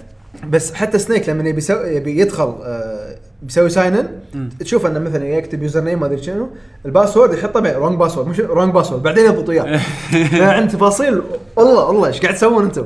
بس حتى سنيك لما يبي يبي يدخل آه بيسوي sign in تشوف إنه مثلا يكتب username ما أدري شنو الـ password يحطه بعد wrong password مش wrong password بعدين يضبط اياه فعند تفاصيل. الله الله إيش قاعد تسوون أنتم؟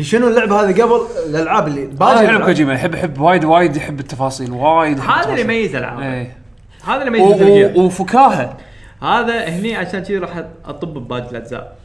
شنو اللعبة هذه قبل؟ الألعاب اللي حلو الألعاب. كوجيما يحب يحب وايد وايد يحب التفاصيل وايد يحب هذا اللي التفاصيل. يميز العاب. إيه. هذا اللي يميز و- وفكاهة. هذا هني عشان كذي راح أطب بباقي الأجزاء.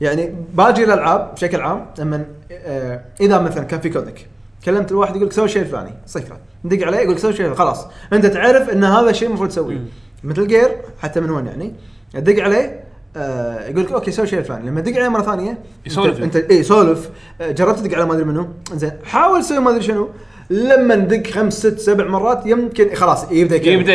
يعني باقي الالعاب بشكل عام لما آه إذا مثلا كان في codec كلمت الواحد يقول لك سوي شيء الفلاني صفره ندق عليه يقول لك سوي شيء خلاص. أنت تعرف إن هذا الشيء المفروض تسويه. مثل جير حتى من وين يعني. تدق عليه آه يقول لك okay سوي شيء الفلاني لما تدق عليه مرة ثانية يسولف. انت, انت اي سولف آه جربت تدق على ما أدري منو. زين حاول تسوي ما أدري شنو. لما ندق خمس ست سبع مرات يمكن خلاص يبدأ يكرر يبدأ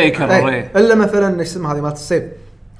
يكرر، إيه. إيه. إلا مثلا إيش اسمها هذه مالت الـ save.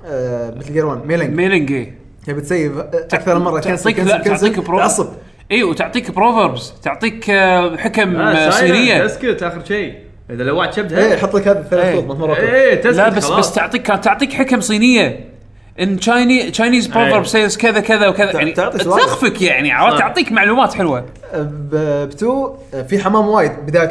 آه مثل جير 1 ميلينج. ميلينج إيه. تبي ت save أكثر من مرة. تعطيك تعطيك تعصب. اي وتعطيك proverbs تعطيك آه، حكم آه، صينيه تسكت آخر شيء. إذا لوعت إيه شبدها يحط لك هذه الثلاث إيه. خطوط مرات إيه تسكت لا بس خلاص. بس تعطيك كانت تعطيك حكم صينية. إن تشايني Chinese proverb أي. سيلز كذا كذا وكذا. يعني. تلخفك يعني عرفت؟ صح. تعطيك معلومات حلوة. ب- ب 2 في حمام وايد بداية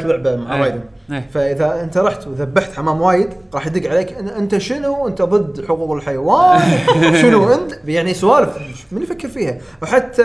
اللعبة مع إيه. رايدن. إيه. فإذا أنت رحت وذبحت حمام وايد راح يدق عليك "أن- أنت شنو؟ أنت ضد حقوق الحيوان. شنو أنت؟ يعني سوالف من يفكر فيها؟ وحتى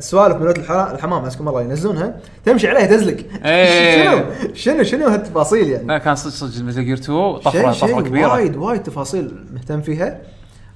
سوالف الح- الحمام اسكم الله ينزلونها تمشي عليها تزلق. إيه. شنو؟ شنو شنو هالتفاصيل يعني؟ لا كان صدق صدق مثل جير 2 طفره طفرة كبيرة. وايد وايد تفاصيل مهتم فيها.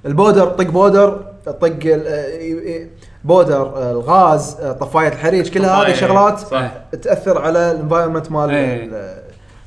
الـ powder طق powder طق ال- آه، powder آه، الغاز آه، طفاية الحريق كل هذه. شغلات صح. تأثر على الـ environment مال إيه. ال-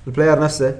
الـ player نفسه.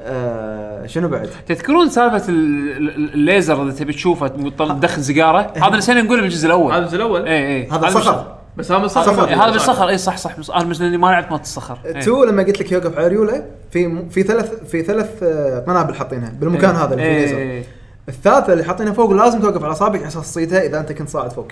آه، شنو بعد؟ تذكرون سالفة ال- ال- الليزر اللي تبي تشوفه تدخل سيجارة؟ هذا نسينا نقوله بالجزء الأول. هذا الجزء الأول؟ اي اي هذا صخر. بس هذا إيه، هذا بالصخر. اي صح صح. بس أنا بس لاني ما لعبت مالت الصخر. إيه. تو لما قلت لك يوقف على ريوله في في ثلاث في ثلاث قنابل حاطينها بالمكان هذا اللي فيه إيه، ليزر إيه. الثالثة اللي حاطينها فوق لازم توقف على اصابعك أساس تصيدها إذا أنت كنت صاعد فوق.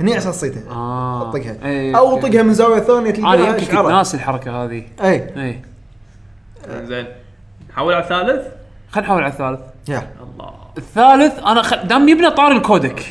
هني أساس تصيدها. آه. تطقها إيه، أو. طقها من زاوية ثانية أنا تلقاها يمكن كنت. ناسي الحركة هذه. اي اي زين. نحول على الثالث؟ خلينا نحول على الثالث. يا. الله. الثالث أنا خ... دام يبنى طار الـ codec.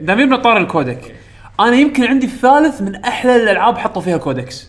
دام يبنى طار الـ codec. أنا يمكن عندي الثالث من أحلى الألعاب حطوا فيها codecs.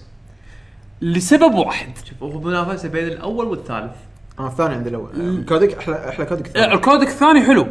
لسبب واحد. شوف هو منافسه بين الأول والثالث. أنا الثاني عندي الأول. الكودك أحلى أحلى كودك لا، الثاني. الـ codec الثاني حلو.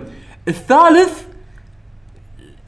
الثالث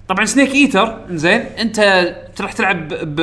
طبعا سنيك ايتر زين. أنت تروح تلعب ب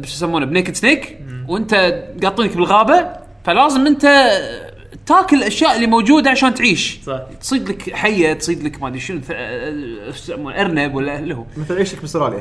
بش يسمونه بنيكد سنيك وأنت قاطينك بالغابة فلازم أنت تاكل الأشياء اللي موجودة عشان تعيش. صح. تصيد لك حية تصيد لك ما أدري شنو آه، أرنب ولا اللي هو. مثل عيشك بأستراليا.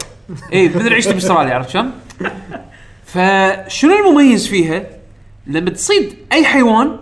اي مثل عيشتي بأستراليا عرفت شلون؟ فشنو المميز فيها؟ لما تصيد أي حيوان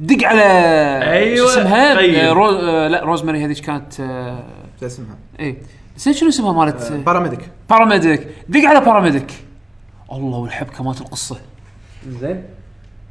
دق على أيوة، شو اسمها؟ طيب. آه، رو... آه، لا روزماري هذيك كانت آه، شو اسمها؟ اي نسيت شنو اسمها مالت؟ Para-Medic Para-Medic دق على Para-Medic الله والحبكة مالت القصة. زين.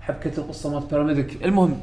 حبكة القصة مالت Para-Medic المهم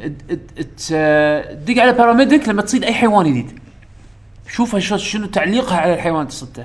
اد- اد- ات- آه، دق على باراميديك لما تصيد أي حيوان جديد شوف شو- شنو تعليقها على الحيوان اللي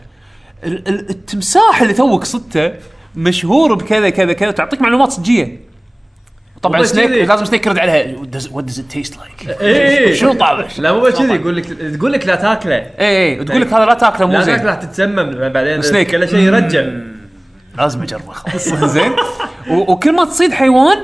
ال- التمساح اللي توك صدته مشهور بكذا كذا كذا تعطيك معلومات صجية. طبعا سنيك. لازم سنيك يرد عليها. what does it taste like شنو طعمه؟ لا مو بس كذي يقول لك تقول لك لا تاكله. اي اي تقول لك هذا لا تاكله مو لا زين. تاكله راح تتسمم بعدين سنيك. كل شيء يرجع. لازم أجربه. خلاص زين. وكل ما تصيد حيوان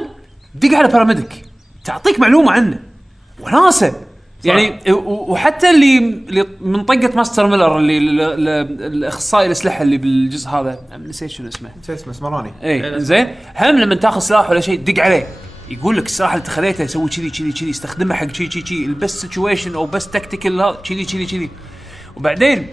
دق على Para-Medic تعطيك معلومة عنه. وناسة. يعني وحتى اللي اللي من طقة ماستر ميلر اللي ال- ال- الأخصائي الأسلحة اللي بالجزء هذا نسيت شنو اسمه. شو اسمه اسمراني. اي زين. هم لما تاخذ سلاح ولا شيء دق عليه. يقول لك السلاح اللي اتخذيته يسوي كذي كذي كذي استخدمه حق كذي كذي كذي الـ best situation أو بس tactical كذي كذي كذي. وبعدين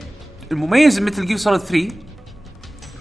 المميز مثل جير سوليد 3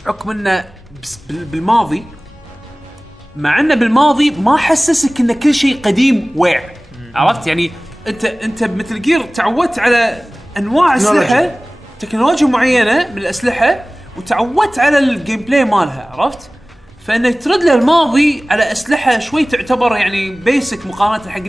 حكم إنه بالماضي مع إنه بالماضي ما حسسك إن كل شيء قديم ويع عرفت؟ يعني أنت أنت بمثل جير تعودت على أنواع أسلحة تكنولوجيا معينة من الأسلحة وتعودت على الـ gameplay مالها عرفت؟ فانك ترد للماضي على أسلحة شوي تعتبر يعني basic مقارنة حق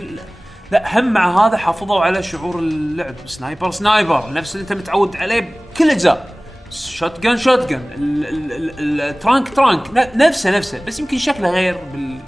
لا هم مع هذا حافظوا على شعور اللعب. sniper sniper نفس اللي أنت متعود عليه بكل أجزاء. shotgun shotgun الـ tranq tranq نفسه نفسه. بس يمكن شكله غير بال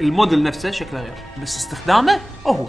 الموديل نفسه شكله غير. بس استخدامه هو.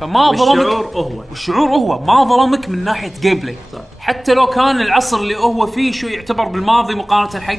فما ظلمك والشعور هو. والشعور هو. ما ظلمك من ناحية gameplay صح. حتى لو كان العصر اللي هو فيه شو يعتبر بالماضي مقارنة حق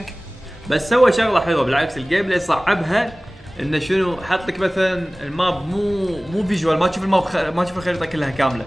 بس سوى شغلة حلوة بالعكس الـ gameplay صعبها إنه شنو حط لك مثلا الـ map مو مو visual ما تشوف الـ map خ... ما تشوف الخريطة كلها كاملة.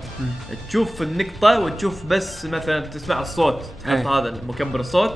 تشوف النقطة وتشوف بس مثلا تسمع الصوت تحط إيه. هذا المكبر الصوت.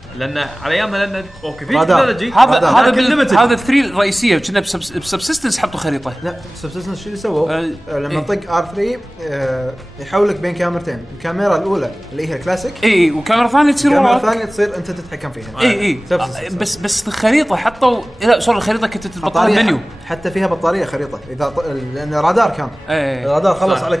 لأن على ايامها لأنه okay في رادار. technology هذا هذا- هذا لكن بال- limited. هذا الثري الرئيسيه كنا بسبسستنس حطوا خريطة. لا سبسيستنس شو اللي سووا؟ آه، آه، لما إيه. تطق ار 3 آه، يحولك بين كاميرتين، الكاميرا الأولى اللي هي كلاسيك اي اي وكاميرا ثانية تصير الكاميرا وراك الثانية تصير أنت تتحكم فيها. اي اي Subsistence. بس بس الخريطة حطوا لا سوري الخريطة كنت تبطل المنيو حتى فيها بطارية خريطة. إذا ط... لأن رادار كان. إيه. الرادار خلص صح. عليك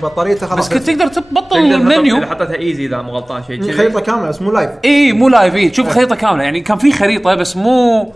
بطاريته خلاص. بس كنت تقدر تبطل تقدر تحط- المنيو. إذا حطيتها ايزي إذا مو غلطان شيء كذي. خريطة كاملة بس مو live اي مو live اي تشوف خريطة كاملة يعني كان في خريطة بس مو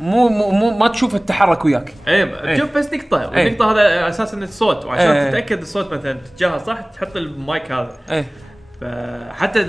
مو مو, مو ما تشوف التحرك وياك إيه تشوف بس نقطة إيه. والنقطة هذا على أساس ان الصوت وعشان إيه. تتأكد الصوت مثلا تتجاهل صح تحط المايك هذا إيه فحتى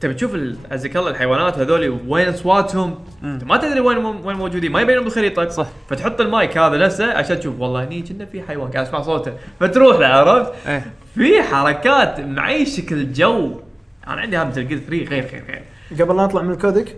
تبي تشوف عزك الله الحيوانات هذول وين أصواتهم ما تدري وين وين موجودين ما يبينون بالخريطة صح. فتحط المايك هذا نفسه عشان تشوف والله هني كنا في حيوان قاعد اسمع صوته فتروح له عرفت؟ إيه. في حركات معيشك الجو أنا عندي هذا مثل 3 غير غير غير قبل لا نطلع من الكودك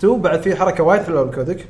تو بعد في حركة وايد حلوة بالكودك.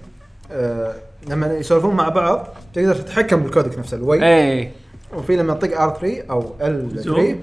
آه لما يسولفون مع بعض تقدر تتحكم بالكودك نفسه الوي اي وفي لما تطق ار3 أو ال3 زوم.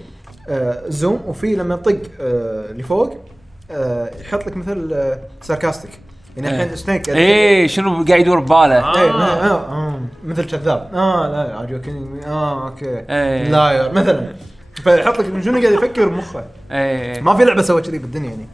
آه زوم. وفي لما تطق آه لفوق آه يحط لك مثل آه ساركاستيك يعني إيه. الحين سنيك اي شنو قاعد يدور بباله. آه. إيه آه آه آه مثل كذاب. آه لا ار يو آه okay. إيه. liar مثلا. فيحط لك شنو قاعد يفكر بمخه. اي ما في لعبة سوت كذي بالدنيا يعني.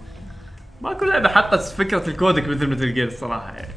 ماكو لعبة حطت فكرة ال codec مثل Metal Gear الصراحه يعني.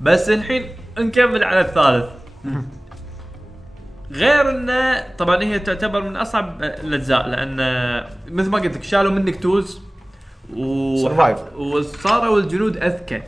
بس الحين نكمل على الثالث. غير إنه طبعا هي تعتبر من أصعب الأجزاء لأن مثل ما قلت لك شالوا منك tools و... وصاروا الجنود أذكى.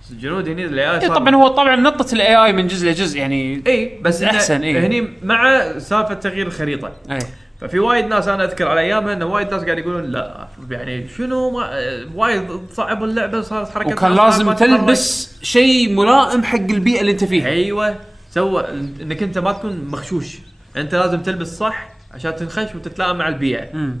الجنود هني ال AI طبعا هو طبعا نطت ال AI من جزء لجزء يعني اي بس إنه أحسن، إيه. هني مع سالفة تغيير الخريطة. اي ففي وايد ناس أنا أذكر على أيامها إنه وايد ناس قاعد يقولون لا يعني شنو ما وايد صعب اللعبة صارت حركات وكان لازم. تلبس شيء ملائم حق البيئة اللي أنت فيها. أيوه. سوى إنك أنت ما تكون مخشوش. أنت لازم تلبس صح عشان تنخش وتتلائم مع البيئة. مم.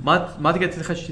ما ما تقدر تخش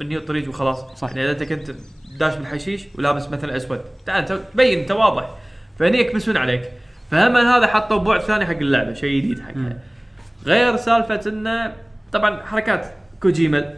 من الطريق وخلاص. صح. يعني إذا أنت كنت داش بالحشيش ولابس مثلا أسود. تعال تبين أنت واضح. فهني يكبسون عليك. فهم هذا حطوا بعد ثاني حق اللعبة شيء جديد حقها. غير سالفة انه طبعا حركات كوجيما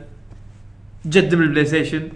جد من ال PlayStation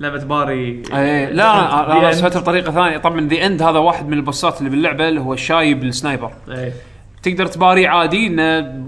لما تباري اي لا أنا. سويتها بطريقه ثانية. طبعا ذا اند هذا واحد من البوسات اللي باللعبة اللي هو الشايب ال sniper. إيه. تقدر تباري عادي انه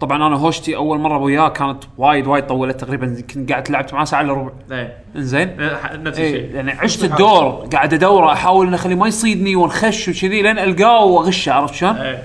طبعا أنا هوشتي أول مرة وياه كانت وايد وايد طولت تقريبا كنت قاعد لعبت معاه ساعة الا ربع. إيه. إنزين؟ إيه، نفس إيه الشيء. يعني عشت الدور قاعد أدوره أحاول إنه اخليه ما يصيدني ونخش وكذي لين ألقاه وأغشه عرفت شلون؟ إيه.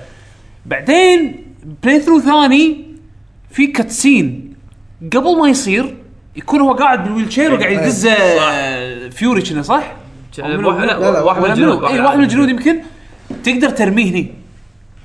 بعدين playthrough ثاني في cutscene قبل ما يصير يكون هو قاعد بال wheelchair وقاعد يدزه Fury كنا صح؟ أو منو- واحد- لا، لا، واحد من ولا الجنود. منو؟ اي واحد من الجنود يمكن تقدر ترميه هني.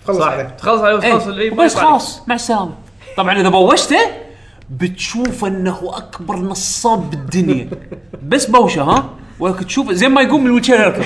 خلص صح. عليه. تخلص عليه وتخلص إيه، عليك. خلاص مع السلامة. طبعا إذا بوشته بتشوف إنه أكبر نصاب بالدنيا. بس بوشة ها؟ ولك تشوف زين ما يقوم من الويلشير يركض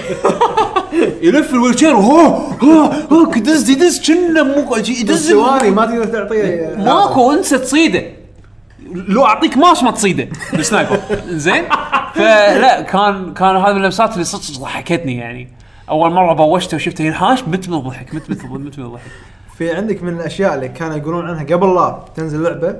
يلف الويلشير هو هو هو يدز يدز كنا مو يدز ثواني ما تقدر تعطيه. ماكو انسى تصيده. لو أعطيك ماش ما تصيده بالسنايبر زين؟ فلا كان كان هذا من اللمسات اللي صدق ضحكتني يعني. أول مرة بوشته وشفته ينحاش مت من الضحك مت مت مت من الضحك في عندك من الأشياء اللي كانوا يقولون عنها قبل لا تنزل اللعبه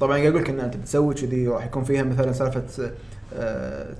طبعا قاعد أقول لك إن أنت بتسوي كذي راح يكون فيها مثلا سالفة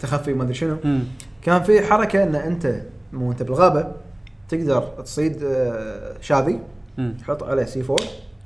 تخفي ما أدري شنو. كان في حركة إن أنت مو أنت بالغابة تقدر تصيد آه، شاذي. تحط عليه سي 4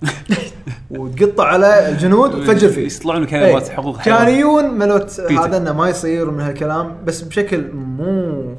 وتقطع على الجنود وتفجر فيه. يطلعون كلمات إيه. حقوق كان يجون ملوت. هذا إنه ما يصير ومن هالكلام بس بشكل مو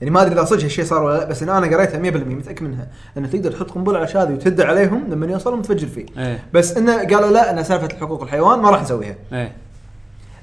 يعني ما أدري إذا صدق هالشيء صار ولا لا بس إن أنا قريتها 100% متأكد منها. إنه تقدر تحط قنبلة على شاذي وتهد عليهم لما يوصلهم تفجر فيه. إيه. بس إنه قالوا لا إن سالفة حقوق الحيوان ما راح نسويها. إيه.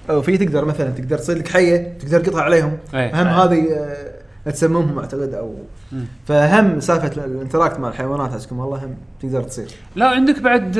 وفي تقدر مثلا تقدر تصيد لك حية تقدر تقطع عليهم. إيه. هم هذه آه، تسممهم أعتقد أو فهم سالفة الانتراكت مع الحيوانات حسكم الله هم تقدر تصير. لا عندك بعد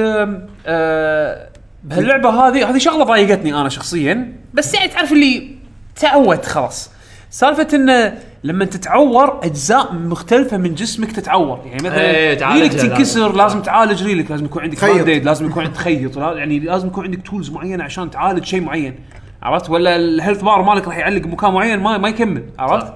آه بهاللعبه هذه هذه شغلة ضايقتني أنا شخصيا بس يعني تعرف اللي تعودت خلاص. سالفة انه لما تتعور أجزاء مختلفة من جسمك تتعور يعني مثلا إيه، ريلك لازم. تنكسر لازم تعالج ريلك لازم يكون عندك خيط. bandage لازم يكون عندك خيط يعني لازم يكون عندك tools معينة عشان تعالج شيء معين عرفت ولا ال health bar مالك راح يعلق بمكان معين ما ما يكمل عرفت؟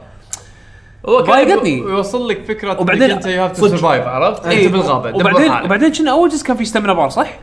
هو كان ضايقتني. يوصل لك فكرة وبعدين أنت you have to. survive عرفت؟ إيه، أنت بالغابة وبعدين. وبعدين كنا أول جزء كان في stamina bar صح؟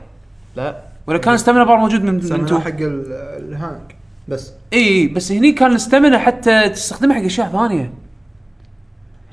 لا ولا كان ستامنا بار موجود من من؟ حق ال- الهانك بس إي بس هني كان الاستامنا حتى تستخدمها حق أشياء ثانية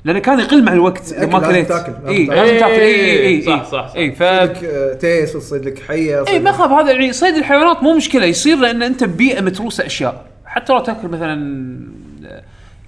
لأنه كان يقل مع الوقت ما لازم كليت تأكل، لازم إي تأكل. لازم تأكل إي إي إي صح، صح، صح. إي ف تصيد لك آه، تيس وتصيد لك حية إي ما لك- اخاف هذا يعني صيد الحيوانات مو مشكلة يصير لأن أنت ببيئه متروسة أشياء حتى لو تأكل مثلا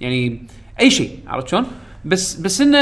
يعني أي شيء عرفت شلون؟ بس بس إنه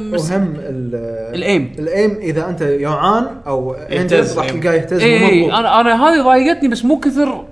مس- وهم ال- الأيم الأيم إذا أنت جوعان أو يهتز انجز راح. تلقاه يهتز إي مو إي مضبوط. أنا أنا هذه ضايقتني بس مو كثر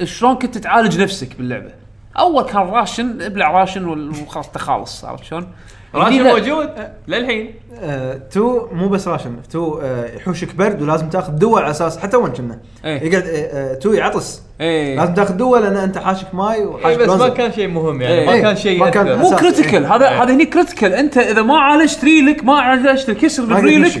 شلون كنت تعالج نفسك باللعبة أول كان راشن ابلع راشن وخلاص تخالص عرفت شلون؟ راشن لا. موجود للحين آه، تو مو بس راشن تو آه، يحوشك برد ولازم تاخذ دواء على أساس حتى وين كنا إيه. يقعد آه، آه، تو يعطس إيه لازم تاخذ دواء لأن أنت حاشك ماي اي وحاشك بس ما. كان شيء مهم يعني إيه. ما إيه. كان شيء ما كان-. مو. كريتيكال هذا إيه. هذا هني كريتيكال أنت إذا ما عالجت ريلك ما عالجت الكسر بريلك تمشي.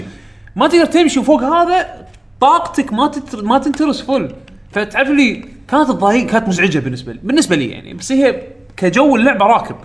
ما تقدر تمشي وفوق هذا طاقتك ما تتر ما تنترس فل فتعرف لي كانت الضايق كانت مزعجة بالنسبة لي بالنسبة لي يعني. بس هي كجو اللعبة راكب.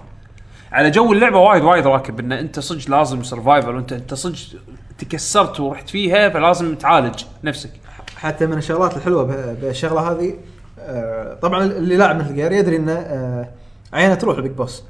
على جو اللعبة وايد وايد راكب. إن أنت صدق لازم survival وانت أنت صدق تكسرت ورحت فيها فلازم تعالج نفسك. حتى من الشغلات الحلوة بالشغلة هذه آه، طبعا اللي لاعب Metal Gear يدري إنه آه، عينه تروح ال Big Boss.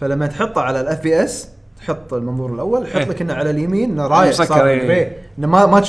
فلما تحطه على ال FPS تحط المنظور الأول يحط. لك إنه على اليمين إنه رايح صار. إنه ما ما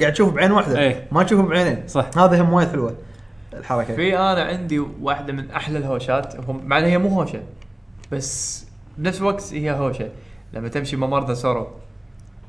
قاعد تشوف بعين واحدة. إيه. ما تشوفه بعينين. صح. هذا هم وايد حلوة. الحركة. في أنا عندي واحدة من أحلى الهوشات هو- مع انها هي مو هوشة بس بنفس الوقت هي هوشة. لما تمشي ممر The Sorrow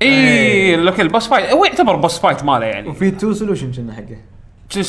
اي لك ال boss fight. هو يعتبر boss fight ماله يعني. وفي two solution كنا حقه.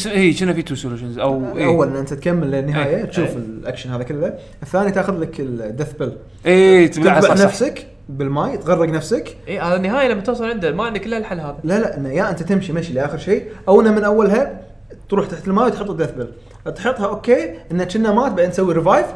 اي كنا في two solutions أو إيه. إن أنت تكمل للنهاية إيه. تشوف إيه. الأكشن هذا كله. الثاني تاخذ لك ال death pill اي تبلع. نفسك بالماء تغرق نفسك. اي هذا النهاية لما توصل عنده ما عندك إلا الحل هذا. لا لا إنه يا أنت تمشي مشي لآخر شيء أو إنه من أولها تروح تحت الماء وتحط ال death pill تحطها okay انه كنا مات بعدين تسوي revive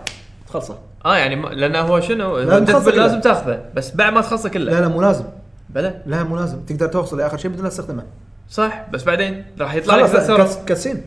تخلصه. آه يعني لأنه هو شنو؟ لازم تخلصه pill. لازم تاخذه بس بعد ما تخلصه كله. لا لا مو لازم. بلى لا مو لازم. تقدر توصل لآخر شيء بدون لا تستخدمه. صح بس بعدين راح يطلع لك cuts- cutscene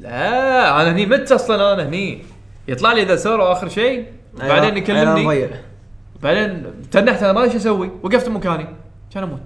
لا أنا هني مت أصلا أنا هني. يطلع لي The Sorrow اخر شيء بعدين أيوة، أنا يكلمني مضيع بعدين تنحت أنا ما أدري شو أسوي. وقفت مكاني. كان أموت.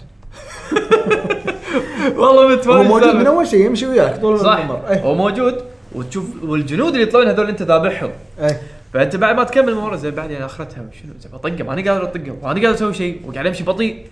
والله مت ما هو موجود. من أول شيء يمشي وياك طول صح اي هو موجود وتشوف والجنود اللي يطلعون هذول أنت ذابحهم. اي فأنت بعد ما تكمل الممر زين بعدين أخرتها شنو؟ زين بطقه ماني قادر اطقه ماني قادر أسوي شيء وقاعد أمشي بطيء.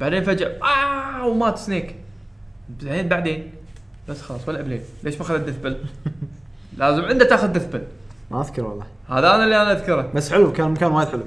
بعدين فجأة آه ومات سنيك. زين بعدين؟ بس خلاص ولا بليل ليش ما أخذ الدث بل؟ لازم عنده تاخذ دث بل. ما أذكر والله. هذا أنا اللي أنا أذكره. بس حلو كان مكان وايد حلو.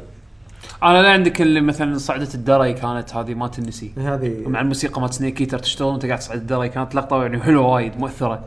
أنا لا عندك اللي مثلا صعده الدري كانت هذه ما تنسي هذه مع الموسيقى مال Snake Eater تشتغل وأنت قاعد تصعد الدري كانت لقطة يعني حلوة وايد مؤثرة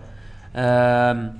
أم،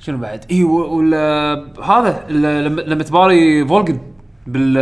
شنو بعد؟ اي وال هذا ال- لما لما تباري Volgin بال؟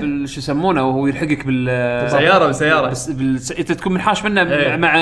بال شو يسمونه وهو يلحقك بال سياره بسياره بس بال... انت تكون منحاش منه إيه. مع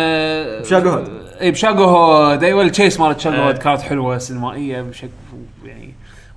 ب Shagohod. اي ب Shagohod أيوه ال chase مالت Shago إيه. hod كانت حلوة سينمائية بشكل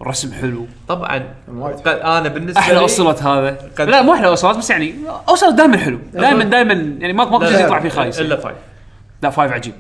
يعني الرسم حلو. طبعا. قد أنا بالنسبة أحلى لي اوصلت هذا. قد- لا مو أحلى اوصلت بس يعني اوصلت دائما حلو. دائما دائما يعني ماكو ماكو شيء يطلع فيه خايس. إلا five لا five عجيب.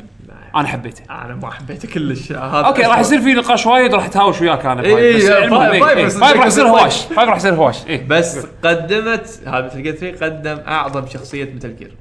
أنا حبيته. أنا ما حبيته كلش هذا okay راح يصير في نقاش وايد راح تهاوش وياك أنا five إيه، إيه، إيه، راح يصير. هواش. five راح يصير هواش. بس قدمت هذا Metal Gear 3 قدم أعظم شخصية Metal Gear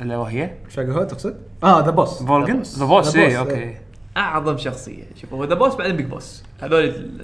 اللي وهي؟ Shagohod تقصد؟ آه The Boss Volgin؟ The Boss. The Boss The اي Boss، okay. أعظم شخصية. شوف هو The Boss بعدين Big Boss هذول ال-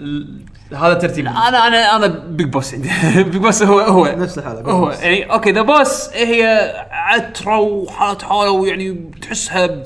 ال- هذا ترتيب. أنا أنا أنا Big Boss عندي. Big Boss هو هو. نفس الحالة هو. يعني okay The Boss هي عتره وحالة حالة ويعني تحسها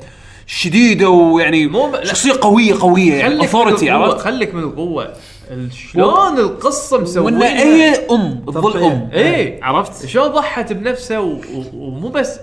شديدة ويعني مو ب- لا. شخصية قوية قوية. يعني authority القوة- عرفت؟ خليك من القوة. ال- شلون القصة وإن هي أم تظل. أم. إيه. عرفت؟ شلون ضحت بنفسها و- و- ومو بس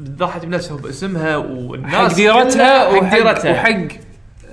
ضحت بنفسها وباسمها والناس حق ديرتها وحق ديرتها. وحق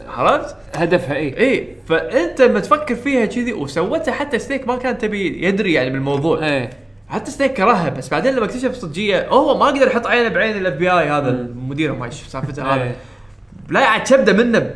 عرفت؟ هدفها اي إيه فأنت لما تفكر فيها كذي وسوتها حتى Snake ما كان تبي يدري يعني بالموضوع. إيه. حتى Snake كرهها بس بعدين لما اكتشف صجيه هو ما قدر يحط عينه بعين ال FBI هذا المدير ما إيش سالفته هذا. إيه. لا عاد كبدة منه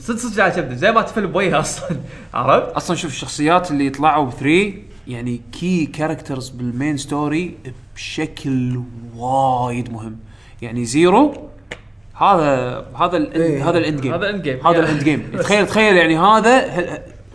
صدق صدق عاد كبدة زي ما تفل بوجهه أصلا. عرفت؟ أصلا شوف الشخصيات اللي طلعوا ب 3 يعني key characters بال main story بشكل وايد مهم. يعني Zero هذا هذا ال إيه. هذا ال end game هذا ال end game. هذا. ال end game تخيل تخيل يعني هذا ه-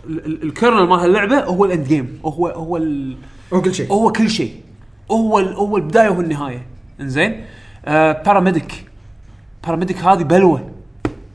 ال- ال- ال kernel مال هاللعبة هو ال end game هو هو ال هو كل شيء. هو كل شيء. هو ال- هو البداية والنهايه إنزين؟ آه Paramedic Paramedic هذه بلوة.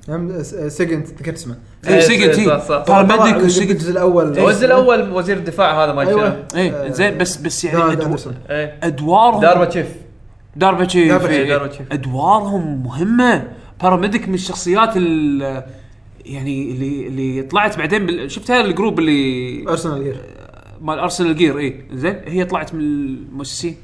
هم S- Sigint ذكرت اسمه. اي إيه، Sigint صح، صح. و Sigint الجزء الأول. الجزء الأول وزير الدفاع هذا ما شنو؟ أيوه إيه. زين بس بس يعني دار- أدو- دارسون. إيه. ادوارهم DARPA chief DARPA chief، DARPA chief. أدوارهم مهمة. Paramedic من الشخصيات ال يعني اللي اللي طلعت بعدين بال... شفتها ال group اللي Arsenal Gear مال Arsenal Gear اي زين هي طلعت من المؤسسين.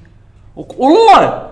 والله!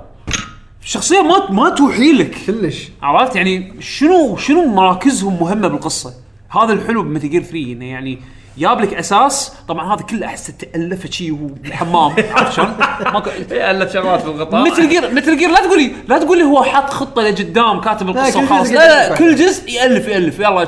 الشخصيه ما ما توحي لك. كلش. عرفت؟ يعني شنو شنو مراكزهم مهمة بالقصة؟ هذا الحلو ب Metal Gear 3 إنه يعني جاب لك أساس. طبعا هذا كله احسه تالفه شي وهو بالحمام عرفت شلون؟ ماكو ألف شغلات بالغطاء Metal Gear Metal Gear لا تقول لي لا تقول لي هو حاط خطة لقدام كاتب القصة وخلاص لا لا. كل جزء يألف يألف. يلا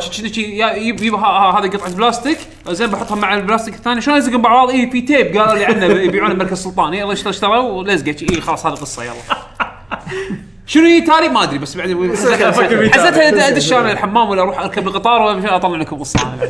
يجيب هذا قطعة بلاستيك. زين بحطها مع البلاستيك الثاني. شلون يلزقون مع بعض؟ اي في tape قالوا لي عنه يبيعونه بمركز السلطان يلا اشتروا اشتروا ولزقه اي خلاص هذه قصة. يلا. شنو هي تالي ما أدري بس بعدين حسيتها. أدش أنا الحمام ولا أروح أركب القطار ولا أطلع لكم قصة.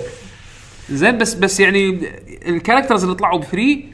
زين بس بس يعني ال characters اللي طلعوا ب three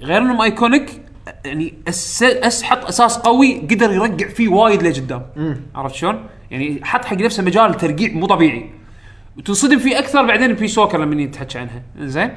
غير إنهم iconic يعني أس أس حط أساس قوي قدر يرقع فيه وايد لقدام عرفت شلون؟ يعني حط حق نفسه مجال ترقيع مو طبيعي. وتنصدم فيه أكثر بعدين في سوكر لما يتحكى عنها. زين؟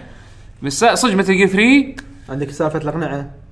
بس صدق Metal Gear 3 عندك سالفة الأقنعة.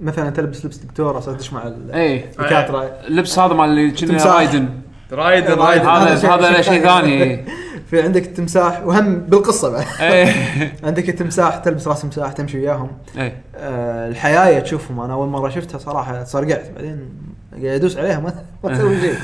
مثلا تلبس لبس دكتور عشان تدش مع ال- اي الدكاترة. اللبس هذا مال اللي كنا تمساح. Raiden. Raiden هذا Raiden. هذا شيء- هذا شيء ثاني. إيه. في عندك التمساح وهم بالقصة بعد. إيه. عندك التمساح تلبس راس تمساح تمشي وياهم. إيه. آه الحيايه تشوفهم. أنا أول مرة شفتها صراحة صرقعت بعدين قاعد أدوس عليها ما ما أسوي شيء.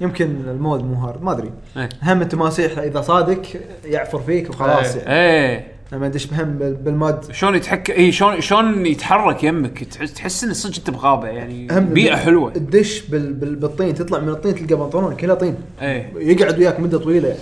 يمكن ال mode مو hard. ما أدري. إيه. هم التماسيح إذا صادق يعفر فيك وخلاص إيه. يعني. لما يدش بهم بال- بال mode شلون يتحك إي شلون شلون يتحرك يمك؟ تحس تحس ان صدق انت بغابة يعني هم بيئة حلوة. تدش بال بال بالطين تطلع من الطين تلقى بنطلون كله طين. إيه يقعد وياك مدة طويلة يعني.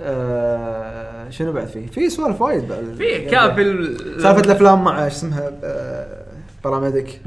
آه شنو بعد فيه؟ في سوالف وايد بعد. في كان في ال- سالفة الأفلام مع شو اسمها؟ آه Paramedic.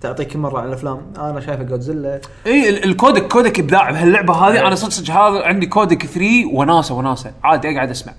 تعطيك كل مرة عن الأفلام. أنا شايفة جودزيلا إي ال- ال codec codec إبداع. بهاللعبة هذه أنا صدق صدق هذا عندي codec 3 وناسه وناسة. عادي أقعد أسمع.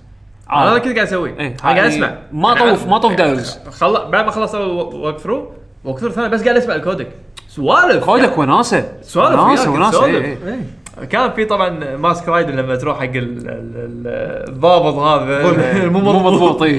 أنا. كنت قاعد أسوي. إيه، أنا قاعد أسمع. ما طوف- ما طوف dialogues. خل... بعد ما خلص walkthrough walkthrough ثاني بس قاعد أسمع ال codec. سوالف. codec وناسة. سوالف وناسة وناسة. إيه، إيه. إيه. كان في طبعا mask Raiden لما تروح حق ال- ال- ال- الضابط هذا. مو مضبوط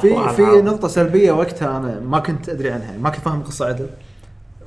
في في نقطة سلبية وقتها أنا ما كنت أدري عنها. ما كنت فاهم القصة عدل.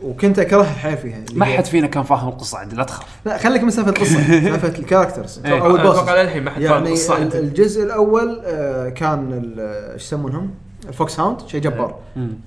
وكنت اكرهها حيل فيها ما حد فينا كان فاهم القصة عندي لا تخاف. لا خليك من سالفة القصة سالفة ال characters إيه. أو ال boss أتوقع للحين ما حد فاهم يعني القصة ال- عندي. الجزء الأول آه، كان ال- إيش يسمونهم؟ ال FOXHOUND شيء جبار.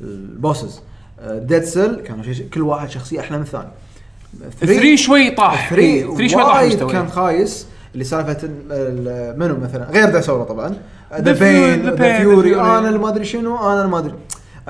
ال bosses Dead Cell كانوا شيء كل واحد شخصية أحلى من الثاني. 3 شوي طاح. 3 3 شوي طاح وايد مستوى كان خايس اللي سالفه ال- ال- منو مثلا؟ غير The Sorrow طبعا. The Pain The Fury. أنا اللي ما أدري شنو أنا اللي ما أدري.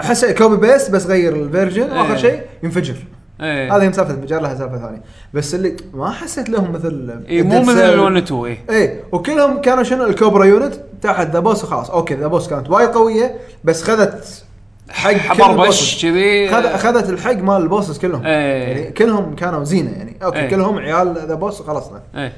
أحس copy paste بس غير ال version واخر إيه. شيء ينفجر. إيه. هذه هم سالفة انفجار لها سالفة ثانية. بس اللي ما حسيت لهم مثل اي مو مثل Cell. 1 2 اي إيه وكلهم كانوا شنو؟ ال Cobra Unit تحت The Boss وخلاص. أوكي The Boss كانت وايد قوية بس خذت حق ال bosses. كذي. خذ اخذت الحق مال ال bosses كلهم. إيه. يعني كلهم كانوا زينة يعني. أوكي إيه. كلهم عيال The Boss وخلصنا. إيه.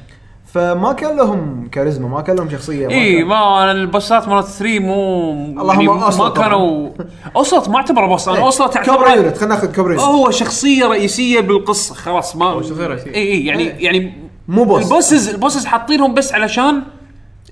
فما كان لهم كاريزما ما كان لهم شخصية ما اي ما البوسات مالت 3 مو اللهم يعني ما. كانوا اوسلوت ما اعتبره boss أنا إيه. Ocelot Cobra اعتبره Unit خلينا ناخذ Cobra Unit هو شخصية رئيسية بالقصة خلاص ما هو شخصية رئيسية. اي اي يعني إيه. يعني مو boss. ال bosses ال bosses حاطينهم بس علشان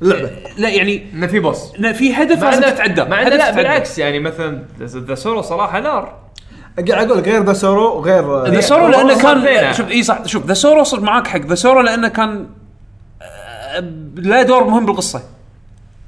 لعبة لا يعني إنه في boss إنه في هدف لازم تتعدى مع انه لا. بالعكس يعني مثلا The Sorrow صراحة نار قاعد أقول لك غير The Sorrow وغير The Sorrow لأنه. كان شوف اي صح شوف The Sorrow صدق معاك حق The Sorrow لأنه كان آه، له دور مهم بالقصة.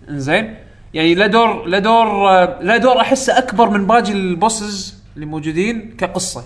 زين يعني له دور له دور آه، له دور احسه أكبر من باقي ال bosses اللي موجودين كقصة.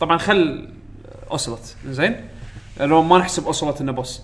طبعا خل اوسلوت زين لو ما نحسب اوسلوت إنه boss.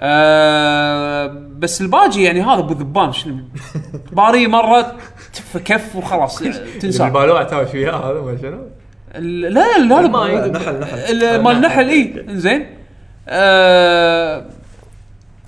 آه بس الباقي يعني هذا أبو ذبان شنو؟ باري مرة تف كف وخلاص يعني تنسى. اللي بالوع تاوش وياه هذا ما شنو؟ لا لا هذا الماي. نحل نحل. ال- مال نحل. إي. زين آه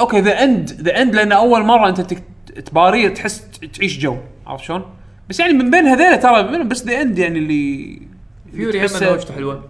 أوكي The End The End لأن أول مرة أنت تباريه تحس تعيش جو عرفت شلون؟ بس يعني من بين هذيلا ترى منهم بس The End يعني اللي Fury هم وجهته حلوة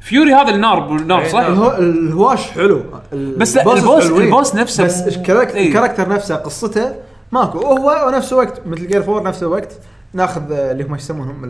Fury هذا النار النار إيه، صح؟ الهو الهواش حلو ال- بس ال boss-. ال boss نفسه بس ال character إيه. ال character نفسه قصته ماكو هو ونفس الوقت مثل Gear four نفس الوقت ناخذ آه، اللي هم إيش يسمونهم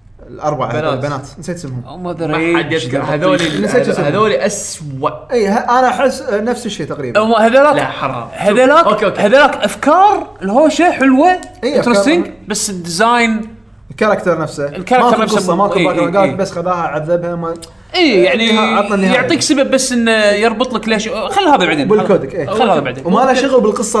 ال- الاربعه بنات. البنات نسيت اسمهم. ما حد يذكر هذول نسيت اسمهم. هذول اسوء إي ه- أنا أحس نفس الشيء تقريبا. هم هذولاك لا حرام. هذولاك أوكي أوكي. هذولاك أفكار الهوشة حلوة interesting. بس ال design ال character نفسه. ال character ماكو نفسه قصة مو- ماكو back. بس خذاها عذبها ما اي يعني عطنا النهاية. يعطيك سبب بس انه يربط لك ليش خل هذا بعدين بال codec إيه. خل هذا بعدين. وما له شغل بالقصة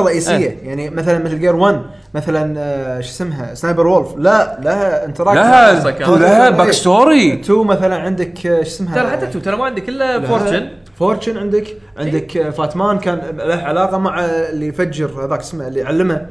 الرئيسية. إيه. يعني مثلا مثل Gear 1 مثلا آه، شو اسمها؟ Sniper Wolf لا لها interact لها لها backstory 2 مثلا عندك آه، شو اسمها؟ ترى حتى two ترى ما عندي كله Fortune Fortune عندك. عندك آه، Fatman كان له علاقة مع اللي يفجر هذاك اسمه اللي علمه.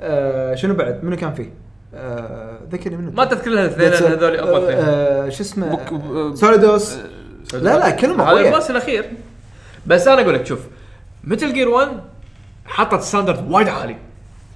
آه شنو بعد؟ منو كان فيه؟ آه ذكرني منو ما تذكر لها الاثنين هذول أقوى اثنين. آه شو اسمه؟ آه، Solidus لا لا كلمة هذا ال boss الأخير. بس أنا أقول لك شوف متل Gear 1 حطت standard وايد عالي.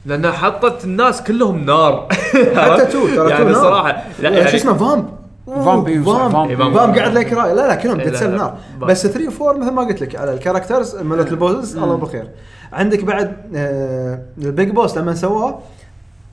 لأنها حطت الناس كلهم نار. حتى two ترى يعني two نار. صراحة. لا آه، يعني شو اسمه؟ Vamp Vamp، Vamp Vamp. قاعد لك رأي. لا لا كلهم تتسل لا، نار. بس 3 و 4 مثل ما قلت لك على ال characters مالت ال bosses الله بالخير عندك بعد آه ال Big Boss لما سواه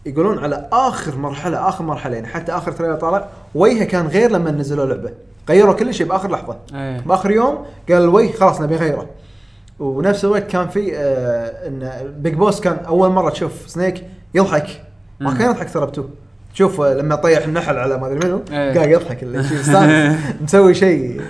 يقولون على آخر مرحلة آخر مرحله يعني حتى آخر trailer طالع وجهه كان غير لما نزلوا لعبة. غيروا كل شيء بآخر لحظة. إيه. بآخر يوم قال الوجه خلاص نبي نغيره ونفس الوقت كان في آه إن Big Boss كان أول مرة تشوف Snake يضحك. ما كان يضحك ترى ب two تشوف آه، لما طيح النحل على ما أدري منو إيه. قاعد يضحك مسوي شيء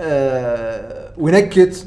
آه وينكت.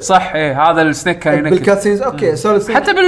صح إيه هذا ال Snake كان ينكت. بال cutscenes أوكي Solid حتى بال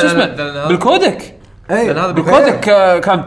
شو لا، اسمه. بال codec. أي هذا بال codec آه، كان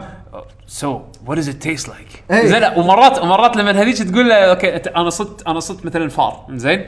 so what is it taste like. زين ومرات ومرات لما هذيك تقول له أوكي أنا صدت أنا صدت مثلا فار زين؟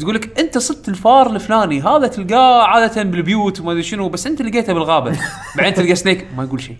تقول لك أنت صدت الفار الفلاني هذا تلقاه عادة بالبيوت وما أدري شنو بس أنت لقيته بالغابة. بعدين تلقى Snake ما يقول شيء.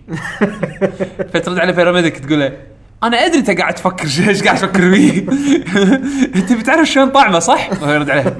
فترد على Para-Medic تقول له أنا أدري أنت قاعد تفكر شو- إيش قاعد تفكر فيه. أنت بتعرف شلون طعمه صح؟ وهو يرد عليه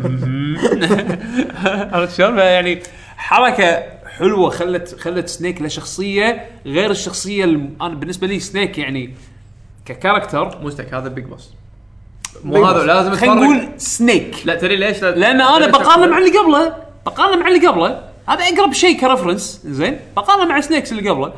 عرفت شلون؟ يعني حركة حلوة خلت خلت Snake له شخصيه غير الشخصية الم... أنا بالنسبة لي Snake يعني ك character mistake هذا Big Boss مو هذا. لازم خلينا نقول Snake لا تدري ليش؟ لا- لأن أنا ليش؟ بقارن أقول؟ مع اللي قبله. بقارن مع اللي قبله. هذا أقرب شيء ك reference زين؟ بقارن مع Snakes اللي قبله.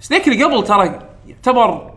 Snake اللي قبل ترى يعتبر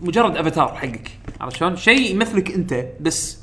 مجرد افاتار حقك. عرفت شلون؟ شيء يمثلك أنت بس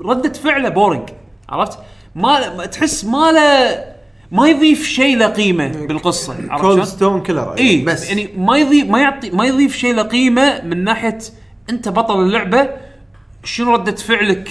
ردة فعله boring عرفت؟ ما- تحس ما له ما يضيف شيء له قيمه بالقصة cold شلون؟ stone killer اي بس بس يعني ما يضيف ما يعطي ما يضيف شيء له قيمه من ناحية أنت بطل اللعبة شنو ردة فعلك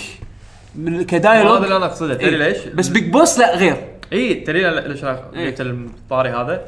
من ك dialogue هذا اللي أنا أقصده تدري إيه. ليش؟ بس Big Boss لا غير إي تدري ليش أنا إيه. جبت الطاري هذا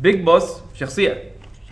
Big Boss شخصية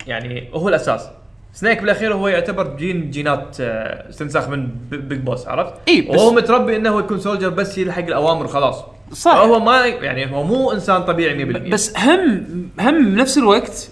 يعني هو الأساس Snake بالأخير هو يعتبر جين جينات آه، استنساخ من Big Boss عرفت؟ إي، بس- وهو متربي إنه هو يكون soldier بس يلحق الأوامر وخلاص صح. هو ما يعني هو مو إنسان طبيعي 100% بس هم هم بنفس الوقت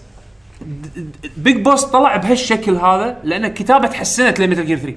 Big Boss طلع بهالشكل هذا لأن كتابة تحسنت ل Metal Gear 3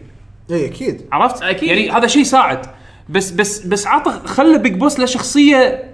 إي أكيد عرفت؟ أكيد. يعني هذا شيء ساعد بس بس بس عطى خلى Big Boss له شخصيه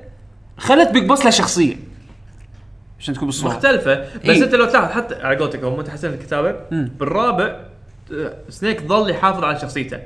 خلت Big Boss له شخصية عشان تكون بالصورة. مختلفة. بس إي. أنت لو تلاحظ حتى على قولتك هو مو تحسن الكتابه بالرابع آه، Snake ظل يحافظ على شخصيته.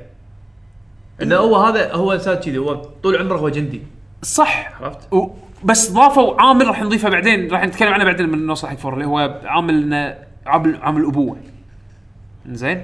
إنه هو هذا هو إنسان كذي. هو طول عمره هو جندي. صح. عرفت؟ و بس ضافوا عامل راح نضيفه بعدين. راح نتكلم عنه بعدين من نوصل حق four اللي هو عامل عامل عامل أبوه. زين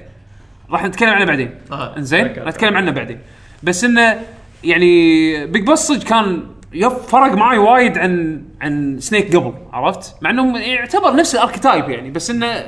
راح نتكلم عنه بعدين. آه، زين أوكي، راح نتكلم عنه بعدين. بس إنه يعني Big Boss صدق كان يف- فرق معي وايد عن عن Snake قبل عرفت؟ مع انه يعتبر نفس ال archetype يعني بس إنه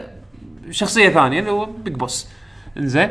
شخصية ثانية اللي هو Big Boss إنزين.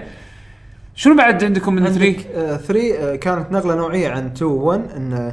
شنو بعد عندكم من 3 عندك 3 آه كانت نقلة نوعية عن 2 1 إن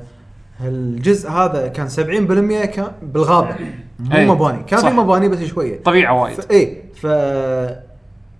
الجزء هذا كان 70% كان بالغابة. مو أي، مباني. كان في. مباني بس شوية. طبيعة وايد. اي ف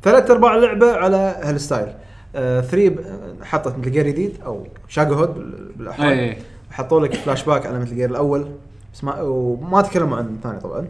ثلاث أرباع اللعبة على هال style. 3 ب... حطت Metal Gear جديد أو Shagohod بال- بالاحرى اي حطوا لك فلاش باك على Metal Gear الأول بس ما وما تكلموا عن الثاني طبعا.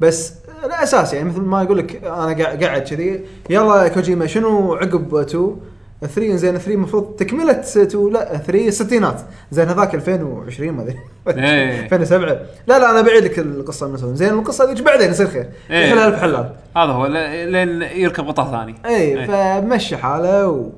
بس الأساس يعني مثل ما يقول لك أنا قاعد كذي يلا كوجيما شنو عقب 2 3 زين 3 المفروض تكملة 2 لا 3 الستينات زين هذاك 2020 ما أدري. إيه. 2007 لا لا أنا بعيد لك القصة من. زين القصة ذيك بعدين يصير خير. إيه. يحلها الف حلال هذا هو لين يركب قطع ثاني. اي فمشي حاله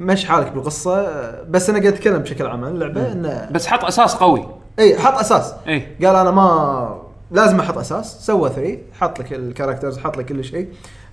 ومشي حالك بالقصة بس أنا قاعد أتكلم بشكل عام عن اللعبة إنه بس حط أساس قوي. إي حط أساس. إي. قال أنا ما لازم أحط أساس سوى 3 حط لك ال characters حط لك كل شيء.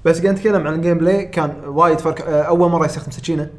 بس قاعد نتكلم عن ال gameplay كان وايد فرق آه، أول مرة يستخدم سكينة.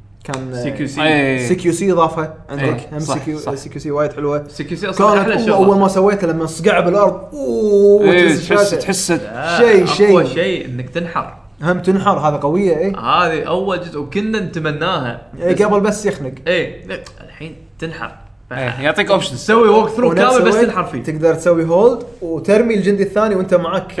كان سي كيو سي. سي كيو سي إضافة عندك. هم صح، سي كيو. سي كيو سي وايد حلوة. CQC أصلا أحلى كانت شغلة. اول ما سويته لما صقع بالأرض أوه تحس تحس لا، شيء- أقوى شيء. شيء إنك تنحر. هم تنحر هذا قوية اي هذه أول جزء وكنا نتمناها. إيه، قبل بس يخنق. إيه الحين تنحر. إيه، يعطيك options تسوي walk through ونفس كامل بس الوقت تنحر فيه. تقدر تسوي hold وترمي الجندي الثاني وأنت معك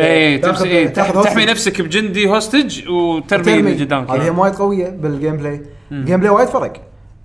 اي تمسك إيه تاخذ تحمي hostage. نفسك بجندي hostage وترمي اللي قدامك. هذه هي وايد قوية بال gameplay ال gameplay وايد فرق.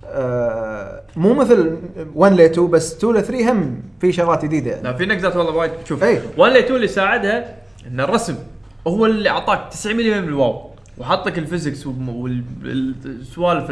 آه مو مثل 1 ل 2 بس 2 ل 3 هم في شغلات جديدة يعني. لا في نقزات والله وايد. شوف إيه. 1 ل 2 اللي ساعدها إن الرسم. هو اللي أعطاك 90% من ال wow وحط لك ال physics والسوالف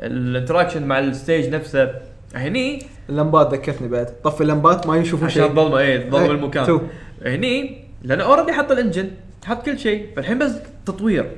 ال interaction مع ال stage نفسه. هني اللمبات ذكرتني بعد. طفي اللمبات ما يشوفون عشان شيء. الظلمه إيه ظلم إيه، المكان. تو. هني لأن already حط ال engine حط كل شيء فالحين بس تطوير.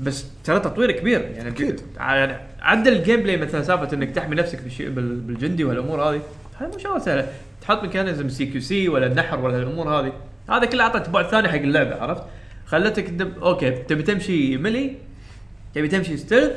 بس ترى تطوير كبير. يعني أكيد. يعني عدل ال gameplay مثلا سالفة إنك تحمي نفسك بالجندي والامور هذه هاي مو شغله سهلة. تحط mechanism CQC ولا النحر ولا الأمور هذه. هذا كله اعطت بعد ثاني حق اللعبة عرفت؟ خلتك دب... أوكي تبي تمشي melee؟ تبي تمشي stealth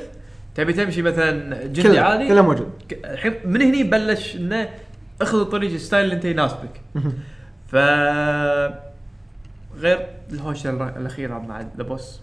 تبي تمشي مثلا جندي كله عادي؟ كله موجود. الحين من هني بلش إنه اخذ الطريق ال style اللي أنت يناسبك. ف غير الهوشة الأخيرة مع The Boss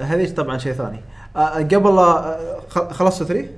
هذيك طبعا شيء ثاني. آه قبل لا آه، خ- خلصتوا 3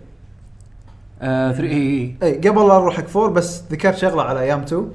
آه 3 اي اي قبل لا نروح حق 4 بس ذكرت شغلة على أيام 2 مهم.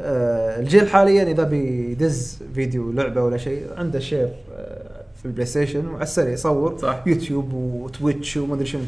آه الجيل حاليا إذا بيدز فيديو لعبة ولا شيء عنده share آه في ال PlayStation وعلى السريع يصور صح. YouTube و Twitch وما أدري شنو.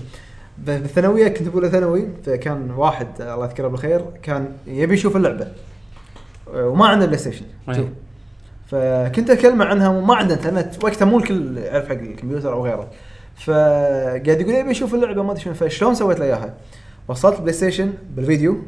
بالثانوية كنت بقول ثانوي فكان واحد الله يذكره بالخير كان يبي يشوف اللعبة. آه، وما عنده PlayStation أي. 2 فكنت أكلمه عنها وما عنده إنترنت وقتها مو الكل يعرف حق الكمبيوتر أو غيره. فقاعد يقول يبي يشوف اللعبة ما أدري شنو. فشلون سويت له إياها؟ وصلت ال PlayStation بالفيديو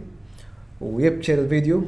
شريط الفيديو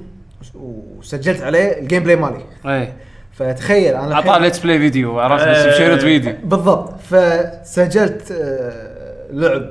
وسجلت عليه ال gameplay مالي. اي فتخيل أنا أعطاه let's play video عرفت؟ بس إيه. بشريط فيديو. بالضبط. فسجلت آه، لعب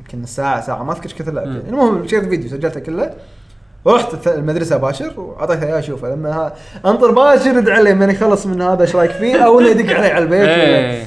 يمكن ساعة ساعة ما أذكر إيش كثر لعب. مم. يعني. المهم شريط الفيديو سجلته كله. ورحت الث- المدرسة باشر وأعطيته إياه أشوفه لما ها أنطر باشر رد عليه من يخلص من هذا إيش رأيك فيه؟ أو إنه يدق علي على البيت ولا- إيه.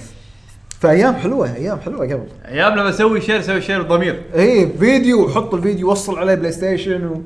فأيام حلوة أيام حلوة قبل. أيام لما أسوي share أسوي share بضمير. اي فيديو وحط الفيديو وصل عليه PlayStation و...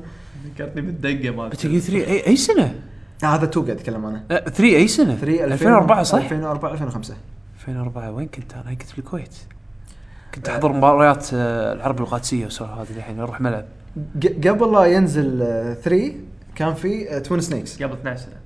ذكرتني بالدقه مالتي بتقول 3 اي أي سنة؟ آه هذا تو قاعد اتكلم أنا لا 3 أي سنة؟ 3 2004 صح؟ 2004 2005 2004 وين كنت أنا؟ كنت بالكويت كنت أحضر مباريات آه، العربي القادسيه والسوالف هذه الحين نروح ملعب. ق- قبل لا ينزل 3 كان في Twin Snakes قبل 12 سنه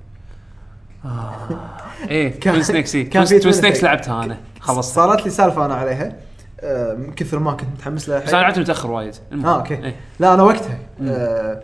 إيه Twin Snakes كان كان في Twin Snakes. لعبتها أنا. خلصت. صارت لي سالفة أنا عليها. آه، من كثر ما كنت متحمس لها. بس أنا لعبت متأخر وايد. آه أوكي. إيه. لا أنا وقتها آه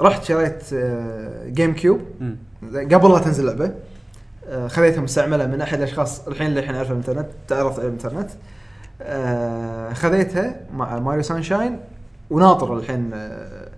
رحت شريت آه GameCube مم. قبل لا تنزل اللعبه آه خذيتها مستعملة من أحد الأشخاص الحين اللي الحين اعرفه الإنترنت تعرفت على الإنترنت. آه خذيتها مع Mario Sunshine وناطر الحين آه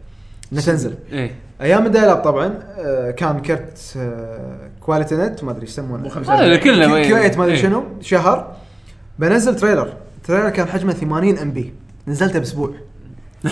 إنها تنزل. إيه. أيام ال dial-up طبعا آه كان كرت آه Quality Net ما أدري إيش يسمونه. كله Q8 ما أدري إيه. شنو شهر. بنزل trailer. trailer كان حجمه 80 MB نزلته بأسبوع.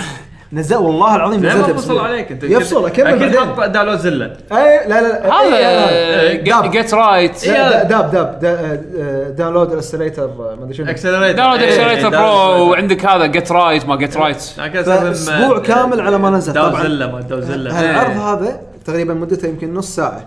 نزل والله العظيم نزلته ما باسبوع فصل عليك؟ انت يفصل أكمل أكيد بعدين. حط داونلود زله اي لا لا لا. هذا إي، إي، داب. جيت رايت لا، داب داب. دا- آه، داونلود الاستريتر ما أدري شنو. اكسلريتر داونلود اكسلريتر برو وعندك هذا جيت رايت ما جيت رايت فأسبوع كامل على ما نزل. طبعاً. داوزله ما داوزله العرض هذا تقريبا مدته يمكن نص ساعة.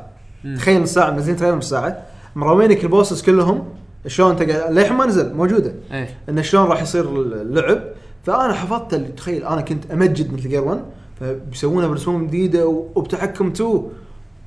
تخيل نص ساعة منزلين تريلر نص ساعة. مراوينك البوسس كلهم شلون انت قاعد- للحين ما نزل؟ موجودة. إيه. انه شلون راح يصير اللعب. فأنا حفظت اللي تخيل أنا كنت أمجد مثل جير 1 فبيسوونها برسوم جديدة وبتحكم 2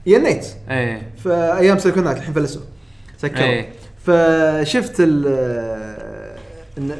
ينيت إيه. فأيام سيكونات الحين فلسوا. سكروا. إيه. فشفت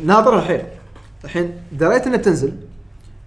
ناظر الحين. الحين دريت إنها بتنزل.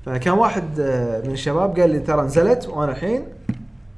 فكان واحد آه، من الشباب قال لي ترى نزلت وأنا الحين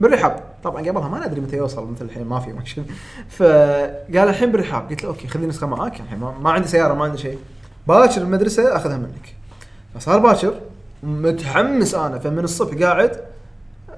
بالرحاب. طبعا قبلها ما ندري متى يوصل مثل الحين ما في ما شنو. فقال الحين بالرحاب. قلت له okay خذي نسخه معاك. الحين ما عندي سيارة ما عندي شيء. باكر المدرسة أخذها منك. فصار باكر متحمس أنا فمن الصبح قاعد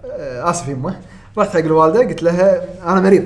آه، آسف يمه رحت حق الوالدة قلت لها أنا مريض.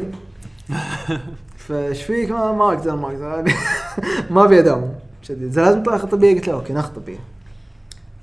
فإيش فيك؟ ما, ما أقدر ما أقدر. ما أبي أداوم. لازم تاخذ طبية؟ قلت له okay ناخذ طبية.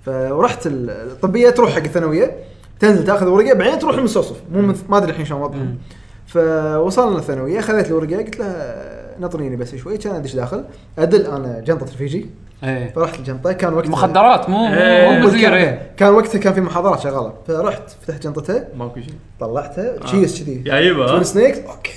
فرحت ال- الطبية تروح حق الثانوية. تنزل تأخذ ورقة بعدين تروح المستوصف. مو ما أدري الحين شلون وضعهم. فوصلنا الثانوية خذيت الورقة قلت لها نطريني بس شوي كان ادش داخل. أدل أنا جنطة رفيجي إيه. فرحت الجنطة. كان وقتها مخدرات مو إيه. مو بزير إيه كان وقتها كان في محاضرات شغالة. فرحت فتحت جنطتها ماكو شيء طلعتها تشيس كذي. جايبها؟ سنيكس أوكي.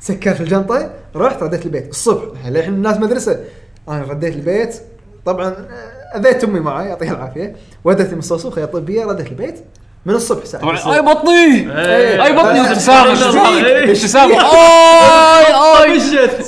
سكرت الجنطة. رحت رديت البيت. الصبح. للحين الناس مدرسة. أنا رديت البيت. طبعا آه، أذيت أمي معي. يعطيها العافية. ودتني مستوصف خياطه طبيه رديت البيت. من الصبح ساعة. أي بطني! إيه. أي بطني بس- ابتسامه إيه. ابتسامه آي آي.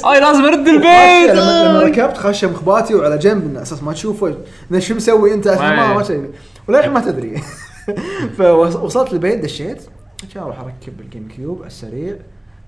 آي لازم أرد البيت. لما. ركبت خشم إخباتي وعلى جنب إن أساس ما تشوفه شو مسوي أنت؟ ما شيء. وللحين ما تدري. فوصلت البيت دشيت. عشان أروح أركب ال GameCube على السريع.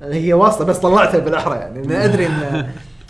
هي واصلة بس طلعتها بالأحرى يعني. أدري ان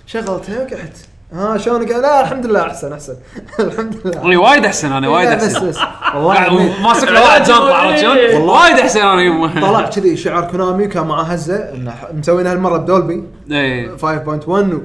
شغلتها وقعدت ها شلونك؟ لا الحمد لله أحسن أحسن. الحمد لله اي وايد أحسن أنا وايد لا، بس احسن بس والله. ماسك له واحد جنطه عرفت شلون؟ إيه. وايد أحسن أنا يمه طلع كذي شعار Konami وكان معاه هزة انه ح- مسوينها هالمرة ب Dolby. إيه. 5.1 و...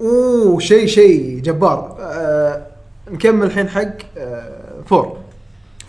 أوه شيء شيء جبار. آه نكمل الحين حق آه four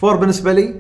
four بالنسبة لي.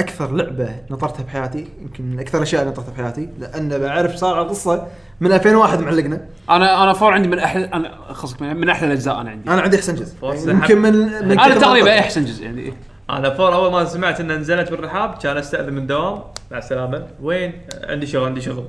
أكثر لعبة نطرتها بحياتي يمكن من أكثر الأشياء اللي نطرتها بحياتي لأن بعرف صار القصة من 2001 معلقنا. أنا أنا four عندي من أحلى أنا خصك من, من أحلى الأجزاء أنا عندي. أنا عندي أحسن جزء. يعني. يمكن من من أنا تقريبا. أحسن جزء يعني. أنا four أول ما سمعت إنها نزلت بالرحاب كان أستأذن من الدوام مع السلامة. وين؟ عندي شغل عندي شغل.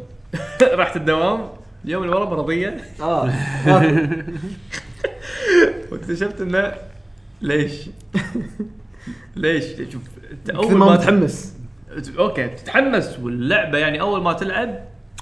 رحت الدوام. اليوم اللي ورا مرضيه آه آه. واكتشفت إنه ليش؟ ليش؟ شوف. أول ما متحمس. okay تتحمس واللعبة يعني أول ما تلعب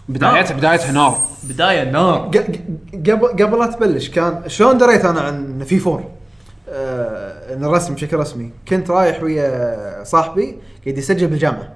بدايتها بدايتها نار. بداية نار. ق- ق- قبل قبل لا تبلش كان شلون دريت أنا عن في four؟ آه إن الرسم بشكل رسمي. كنت رايح ويا صاحبي قاعد يسجل بالجامعة.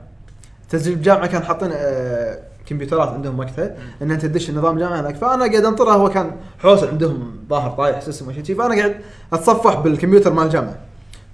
تسجيل بالجامعة كان حاطين آه كمبيوترات عندهم وقتها. إن أنت تدش النظام الجامعي هناك. فأنا قاعد انطره هو كان حوسة عندهم ظاهر طايح system وشي. شي، فأنا قاعد أتصفح بالكمبيوتر مال الجامعة.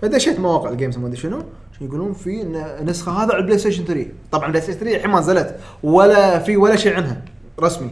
فدشيت مواقع ال games ما أدري شنو. يقولون في نسخة هذا على ال PlayStation 3 طبعا ال PlayStation 3 الحين ما نزلت ولا في ولا شيء عنها رسمي.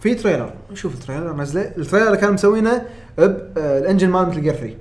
في trailer نشوف ال trailer نزله ال trailer كانوا مسوينه بال engine مال Metal Gear 3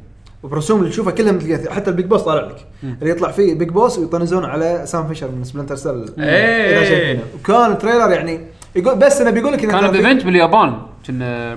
وبرسوم اللي تشوفها كلها Metal Gear 3 حتى ال Big Boss طالع لك. اللي يطلع فيه Big Boss ويطنزون على Sam Fisher من Splinter Cell. إذا شايفينه. وكان ال trailer يعني يقول بس أنا بيقول لك إنه كان ب event باليابان كنا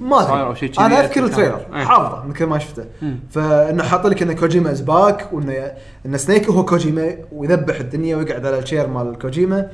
ما أو ادري شيء أنا أذكر ال trailer. إيه. حافظه من كل ما شفته. فإنه حاط لك إنه Kojima is back وانه ان Snake هو كوجيما ويذبح الدنيا ويقعد على ال chair مال كوجيما.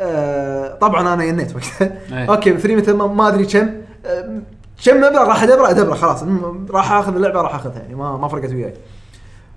آه طبعا أنا ينيت وقتها. إيه. okay 3 مثل ما, أدري كم. آه، كم مبلغ راح أدبره؟ أدبره خلاص. راح آخذ اللعبة راح آخذها يعني ما ما فرقت وياي.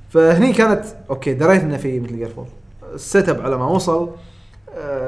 فهني كانت okay دريت إنه في Metal Gear 4 ال setup على ما وصل.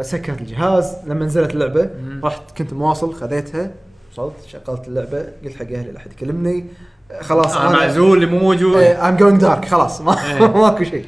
سكرت الجهاز. لما نزلت اللعبة رحت كنت مواصل خذيتها وصلت شغلت اللعبة قلت حق أهلي لا احد يكلمني. آه، خلاص أنا معزول اللي مو موجود. I'm going dark خلاص ما إيه. ماكو شيء.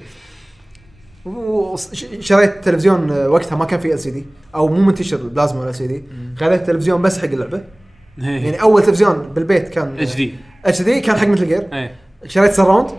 وشريت تلفزيون آه، وقتها ما كان في LCD أو مو منتشر البلازما ولا LCD خذيت تلفزيون بس حق اللعبة. إيه. يعني أول تلفزيون بالبيت كان HD HD كان حق Metal Gear إيه. شريت surround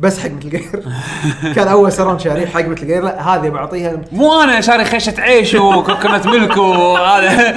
بس حق Metal Gear كان أول surround شاريه حق Metal Gear لا هذه بعطيها. مو أنا شاري خيشه عيش و coconut milk وهذا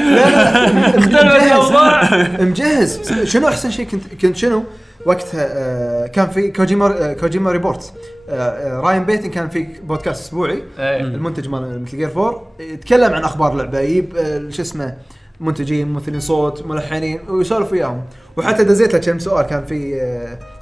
اختلفت الأوضاع. مجهز. شنو أحسن شيء كنت كنت شنو؟ وقتها آه كان في كوجيما آه Kojima Report آه Ryan Payton كان في بودكاست أسبوعي. إيه. المنتج مال Metal Gear 4 يتكلم عن أخبار اللعبه يجيب شو اسمه منتجين ممثلين صوت ملحنين ويسولف وياهم. وحتى دزيت له كم سؤال. كان في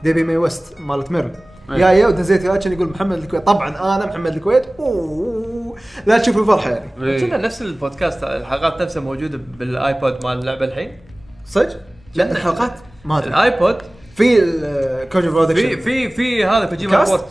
Debi Mae West مالت Meryl. جاية ودزيت وياه كان يقول محمد الكويت. طبعا أنا محمد الكويت. أوه. لا تشوف الفرحة يعني. إيه. كنا نفس البودكاست الحلقات نفسها موجودة بال iPod مال اللعبة الحين. صدق؟ لا الحلقات ما أدري. ال iPod. في ال- Koji Production في في في هذا Kojima؟ Report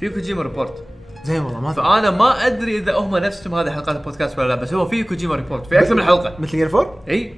في Kojima Report زين والله ما أدري. فأنا ما أدري إذا هم نفسهم هذه حلقات البودكاست ولا لا بس هو في Kojima Report في أكثر من حلقة. Metal Gear 4 إي.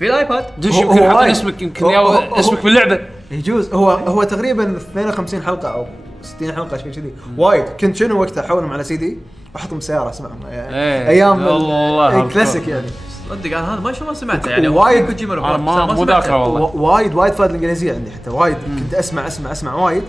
في الآيباد. دش هو- يمكن هو. اسمك يمكن هو- يا هو- هو- اسمك باللعبة. يجوز. هو هو تقريبا 52 حلقة أو 60 حلقة شيء كذي. وايد. كنت شنو وقتها؟ احولهم على سي دي. وأحطهم بالسياره اسمعهم إيه. أيام والله ال- هارد كلاسيك. يعني. صدق أنا هذا ما شو ما سمعته يعني. وايد- كوجيما أنا ريبورت ما- بس مو سمعته. ذاكره والله. و- وايد وايد فائده الإنجليزية عندي حتى. وايد. كنت اسمع اسمع أسمع وايد.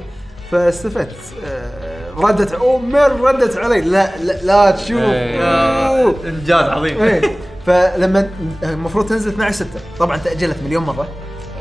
فاستفدت. آه، ردت اوه مير ردت علي. لا لا, لا تشوف. آه، إنجاز عظيم. إيه. فلما المفروض تنزل 12 6 طبعا تاجلت مليون مرة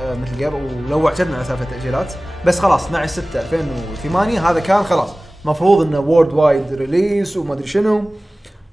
آه، Metal Gear ولو اعتدنا على سالفة التأجيلات. بس خلاص 12 6 2008 هذا كان خلاص. مفروض إنه worldwide release وما أدري شنو.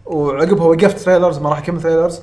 وعقبها وقفت trailers ما راح أكمل trailers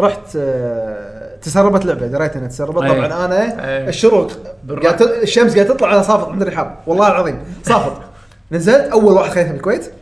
رحت آه، تسربت لعبة دريت إنها تسربت. أي. طبعا أنا أي. الشروق الشمس قاعد تطلع أنا صافط عند الرحاب والله العظيم صافط. نزلت أول واحد خذيتها بالكويت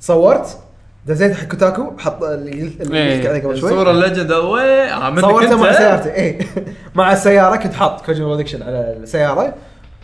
صورت. دزيت حق Kotaku حط اللي. قلت عليه قبل شوي. الصورة ال legend اوي عامل صورته مع سيارتي. اي مع السيارة كنت حاط Koji Production على السيارة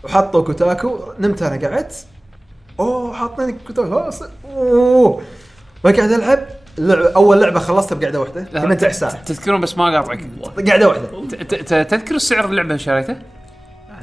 وحطوا Kotaku. نمت أنا قعدت. أوه حاطين كوتاكو. أوه وقاعد ألعب. لعبة أول لعبة خلصتها بقعدة واحدة. 18 ساعه تذكرون بس ما اقاطعك قعدة واحدة. تذكر سعر اللعبة اللي شريته؟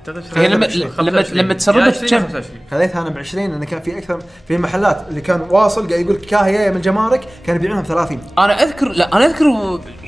اعتقد هي لما- لما- لما تسربت كم؟ خذيتها أنا ب 20 لأن كان في أكثر في محلات اللي كان واصل قاعد يقول لك جاية من الجمارك كان يبيعونها ب 30 أنا اذكر لا أنا أذكر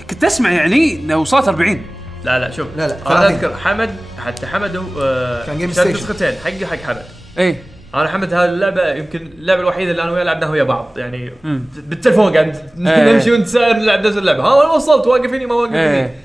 كنت أسمع يعني انه وصلت 40 لا لا شوف لا، لا، أنا 30. أذكر حمد حتى حمد آه، كان Game Station. نسختين حقي حق حمد اي أنا حمد هذه اللعبة يمكن اللعبة الوحيدة اللي أنا وياه لعبناها ويا بعض يعني. بالتلفون قاعد إيه. نمشي ونتساءل نلعب نفس اللعبة ها وين وصلت واقفيني ما واقفيني إيه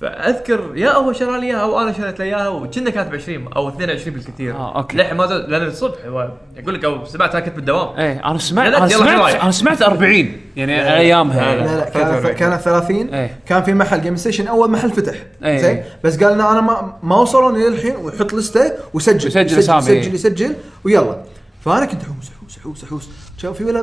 فأذكر يا هو شرى لي إياها أو أنا شريت له إياها وكنا كانت ب 20 أو 22 بالكثير آه، أوكي. للحين ما لأن الصبح هو يقول لك أو سمعتها كنت بالدوام إيه أنا سمعت أنا سمعت. أنا سمعت 40 يعني أيامها لا، لا لا كانت 43. كانت 30 إيه. كان في محل Game Station أول محل فتح إيه. زين بس قال لنا أنا ما ما وصلوني للحين ويحط لسته ويسجل يسجل أسامي. يسجل يسجل ويلا فأنا كنت احوس احوس احوس احوس شوف في ولا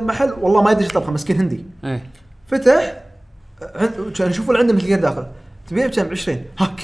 محل والله ما يدري إيش طبخة مسكين هندي إيه فتح عند- كان يشوف اللي عنده مثل داخل تبيع بكم 20 هاك.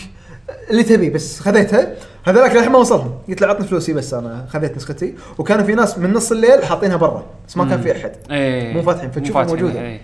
اللي تبي بس. خذيتها. هذاك للحين ما وصلهم قلت له عطني فلوسي بس أنا خذيت نسختي. وكانوا في ناس من نص الليل حاطينها برا بس ما كان في أحد. إيه. مو فاتحين، فتشوفها فاتحين، موجودة.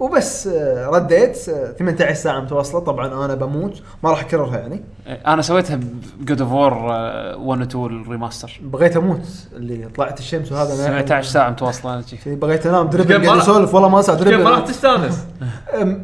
إيه. وبس آه، رديت آه، 18 ساعة متواصلة. طبعا أنا بموت. ما راح أكررها يعني. إيه. أنا سويتها ب God of War 1 و 2 ال remaster بغيت أموت. اللي طلعت الشمس وهذا أنا- 18 ساعة متواصلة شي. شي بغيت أنام. دربل قاعد يسولف والله ما اسع كيف ما راح دربل تستانس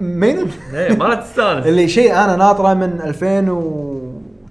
مين؟ إيه، ما راح تستانس. اللي شيء أنا ناطره من 2000 و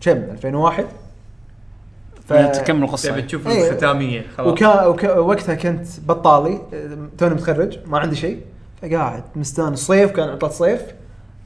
كم؟ 2001 ف تكمل القصة. تبي إيه. تشوف إيه. الختامية. خلاص. وكا وكا وقتها كنت بطالي. توني متخرج. ما عندي شيء. فقاعد مستانس. صيف كان عطلة صيف.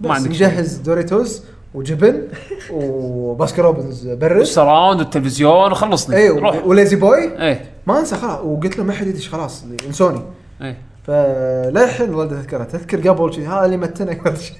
ما عندك شيء. مجهز Doritos وجبن و Baskin Robbins برد وال surround والتلفزيون وخلصني. اي روح. و La-Z-Boy. إيه. ما أنسى خلاص. وقلت له ما حد يدش خلاص إنسوني. إيه. فللحين ولد اذكرها تذكر قبل شيء هذا اللي متنا قبل شيء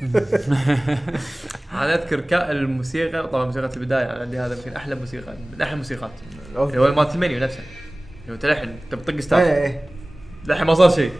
أنا أذكر كا الموسيقى. طبعا موسيقى البداية عندي هذا يمكن أحلى موسيقى من أحلى الموسيقات. اللي هو مالت المنيو نفسه. اللي هو انت للحين تبي تطق start إيه إيه. للحين ما صار شيء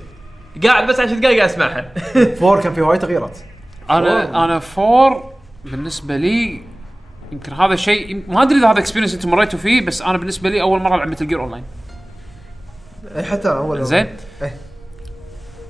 قاعد بس عشر دقائق قاعد اسمعها. four كان في وايد تغييرات. أنا أنا four بالنسبة لي يمكن هذا شيء ما أدري إذا هذا experience أنتم مريتوا فيه بس أنا بالنسبة لي أول مرة ألعب مثل جير اونلاين اي حتى أول زين. إيه.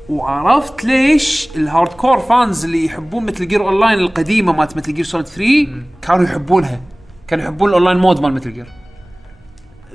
وعرفت ليش ال hardcore fans اللي يحبون Metal Gear Online القديمة مالت Metal Gear Solid 3 كانوا يحبونها. كانوا يحبون ال online mode مال Metal Gear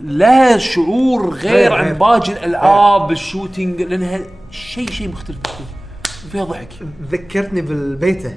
لها شعور غير غير- عن غير. باقي الألعاب ال shooting لانها شيء شيء مختلف وفيها ضحك ذكرتني بالبيتا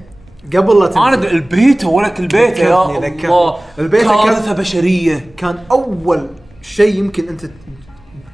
قبل لا تنزل. أنا البيتا ولك البيتا يا ذكرتني- ذكرتني. الله البيتا كان- كارثه بشرية كان أول شيء يمكن أنت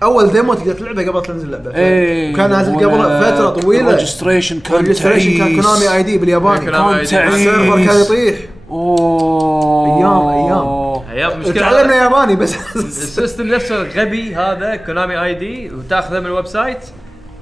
أول demo تقدر تلعبه قبل تنزل اللعبة إيه وكان نازل قبل فترة طويلة ال registration كان registration كان. Konami ID بالياباني كان ID. ال server كان يطيح أوه أيام- أيام. أيام مشكلة تعلمنا ياباني بس. ال system نفسه الغبي هذا Konami ID وتاخذه من ال website.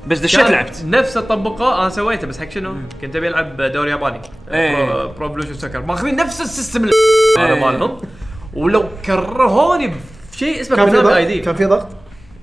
بس دشيت لعبت. نفسه طبقه أنا سويته بس حق شنو؟ كنت أبي ألعب دوري ياباني. إيه. Pro- Evolution Soccer ماخذين نفس ال system اللي هذا إيه. مالهم. ولو كرهوني بشيء اسمه Konami ID. كان في ضغط؟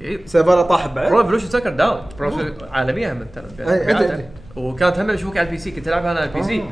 إيه. server طاحت بعد؟ Pro Evolution Soccer down Pro عالمية هم ترى. أدري. وكانت هم مشبوكه على ال PC كنت العبها أنا على ال PC.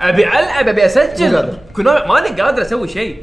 أبي ألعب أبي أسجل. Konami ماني قادر أسوي شيء.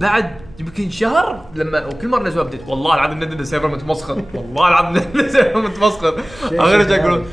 بعد يمكن شهر لما وكل مرة نزلوا update والله العظيم نزل ال server متمسخر. والله العظيم نزل ال server متمسخر. اخر شيء يقولون؟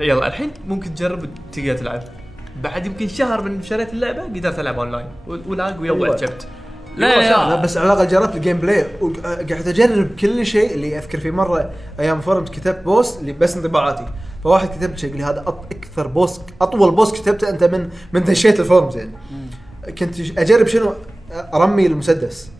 يلا الحين ممكن تجرب تقدر تلعب. بعد يمكن شهر من شريت اللعبة قدرت ألعب online و lag ويا. شبت لا، لا،. لا بس على الأقل جربت ال gameplay وقعدت أجرب كل شيء اللي أذكر في مرة أيام forums كتبت post اللي بس انطباعاتي. فواحد كتب شيء يقول لي هذا أط- أكثر post أطول post كتبته أنت من من دشيت ال forums يعني. كنت أجرب شنو؟ ارمي المسدس.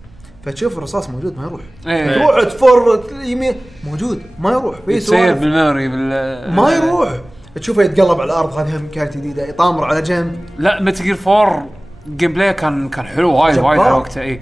فتشوف الرصاص موجود ما يروح. إيه. تروح تفر يمين. موجود ما يروح. يتسير سوالف. بال memory بال ما يروح. تشوفه يتقلب على الأرض هذه كانت جديدة. يطامر على جنب. لا Metal Gear 4 gameplay كان كان حلو وايد وايد. على وقته اي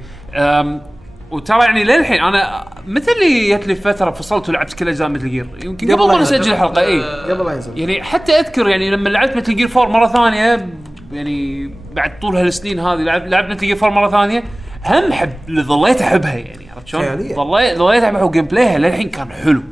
وترى يعني للحين أنا متى اللي جت لي فترة فصلت ولعبت كل أجزاء Metal Gear يمكن قبل ما نسجل. الحلقة اي قبل لا ينزل. يعني حتى أذكر يعني لما لعبت Metal Gear 4 مرة ثانية يعني بعد طول هالسنين هذه لعبت Metal Gear 4 مرة ثانية هم حب ظليت أحبها يعني عرفت شلون؟ ظليت ظليت أحبها و gameplay ها للحين كان حلو.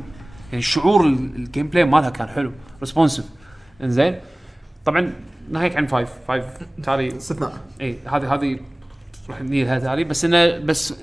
يعني شعور ال- ال gameplay مالها كان حلو responsive إنزين؟ طبعا ناهيك عن five five تالي. استثناء إي هذه هذه راح نيلها تالي بس انه بس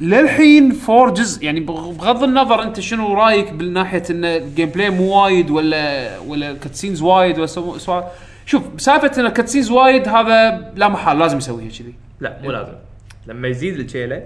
للحين فورجز يعني بغ- بغض النظر أنت شنو رأيك بالناحية إن ال gameplay مو وايد ولا ولا cutscenes وايد ولا سو- شوف سالفة إن cutscenes وايد هذا لا محال لازم يسويها كذي. لا مو لازم. لما يزيد الشيله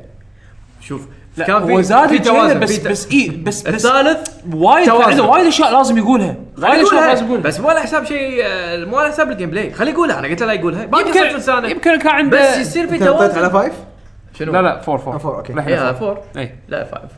شوف لا كان هو زاد توازن، بس بس اي بس بس الثالث وايد توازن. عنده وايد أشياء لازم يقولها. وايد أشياء لازم يقولها. بس مو على حساب شيء آه، مو على حساب ال gameplay خليه يقولها أنا قلت له لا يقولها. صفر يمكن لسانه يمكن كان عنده بس يصير في نطيت على توازن five شنو؟ لا لا four four four، يا four. four اي لا five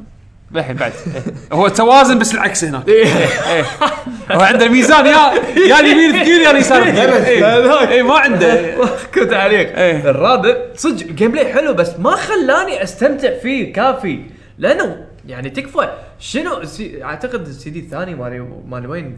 للحين بعد إيه. هو توازن بس العكس هناك إيه. هو عنده الميزان يا يا اليمين ثقيل يا اليسار ثقيل اي إيه، ما عنده كنت عليك إيه. الرابع صدق ال gameplay حلو بس ما خلاني استمتع فيه كافي لأنه يعني تكفى شنو سي... أعتقد السي دي الثاني مالي مالي وين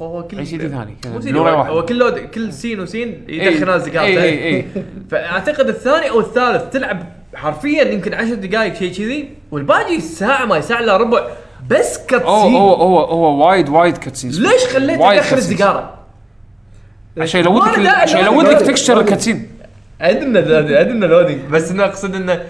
هو كل ثاني؟ مو سي دي واحد واحد. هو كل load كل scene و scene إيه. يدخل ناس دقائق إيه، إيه، إيه. فأعتقد الثاني أو الثالث تلعب حرفيا يمكن 10 دقائق شيء كذي والباقي ساعة ما ساعه إلا ربع. بس cutscene هو هو هو هو وايد وايد cutscenes ليش خليته يدخل. السيجارة؟ عشان ي load لك عشان ي load لك texture ال cutscene عندنا عندنا loading بس أنا أقصد إنه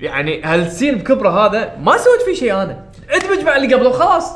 يعني هال scene بكبره هذا ما سويت فيه شيء أنا. ادمج مع اللي قبله وخلاص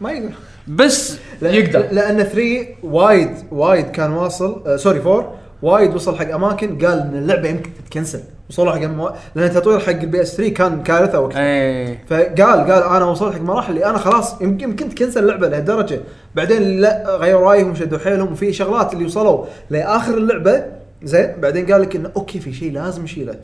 ما يقدر. بس يقدر. لأن 3 وايد وايد كان واصل آه sorry 4 وايد وصل حق أماكن قال إن اللعبة يمكن تت cancel. وصلوا حق المو... لأن التطوير حق ال PS 3 كان كارثة وقتها. إيه. فقال قال أنا وصلت حق مراحل اللي أنا خلاص يمكن يمكن ت cancel اللعبة لهالدرجة. بعدين لا غيروا رأيهم وشدوا حيلهم وفي شغلات اللي وصلوا لآخر اللعبة زين. بعدين قال لك إنه okay في شيء لازم نشيله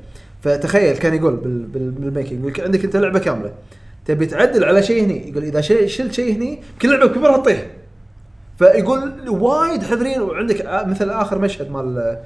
فتخيل كان يقول بال بال بال making يقول عندك أنت لعبة كاملة. تبي تعدل على شيء هني؟ يقول إذا شيء شلت شيء هني كل لعبة بكبرها تطيح فيقول وايد حذرين وعندك مثل آخر مشهد مال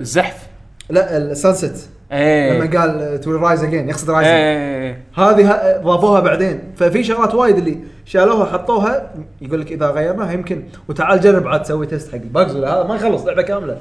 الزحف. لا ال sunset إيه لما قال to rise again يقصد rise إيه هذه ضافوها بعدين. ففي شغلات وايد اللي شالوها حطوها يقول لك إذا غيرناها يمكن. وتعال جرب عاد تسوي test حق ال bugs ولا هذا ما يخلص لعبة كاملة.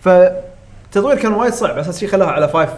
فالتطوير كان وايد صعب أساس شيء خلاها على five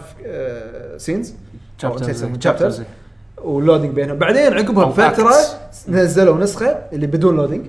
scenes chapters وال loading بينهم. بعدين عقبها بفترة. نزلوا نسخة اللي بدون loading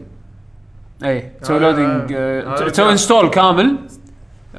إيه. تسوي آه، لودينج آه، تسوي آه. انستول كامل.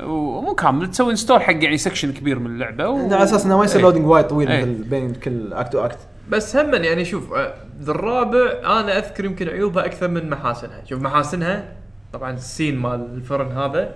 ومو كامل تسوي انستول حق يعني سكشن كبير من اللعبة و... على أساس إنه ما يصير. لودينج وايد طويل. مثل بين كل اكت واكت بس هم يعني شوف آه، ذا الرابع أنا أذكر يمكن عيوبها أكثر من محاسنها شوف محاسنها طبعا السين مال الفرن هذا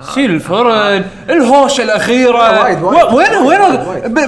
سين الفرن الهوشه الأخيرة وايد- وايد. و- وين وين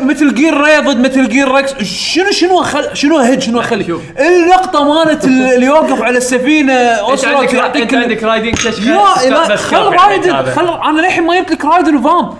مثل جير ري ضد مثل جير ريكس شنو شنو أخل شنو اهد شنو شوف. اللقطة مالت ال- اللي يوقف على السفينة اوسلوت يعطيك انت عندك رايدنج تشكيل يا خل رايدن. خل أنا للحين ما جبت لك رايدن وفامب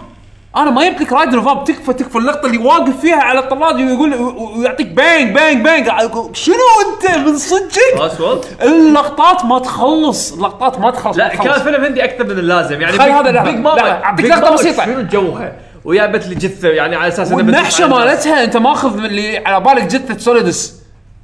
أنا ما جبت لك Raiden و Vamp تكفى تكفى اللقطة اللي واقف فيها على الطراد ويقول ويعطيك bang bang bang شنو أنت من صدقك اللقطات ما تخلص اللقطات ما تخلص لا ما تخلص. كان فيلم هندي أكثر من اللازم يعني خلي هذا. Big Mama لقطة Mama بسيطة. شنو جوها وجابت لي جثة يعني على أساس الناس. مالتها أنت ماخذ من اللي على بالك جثة Solidus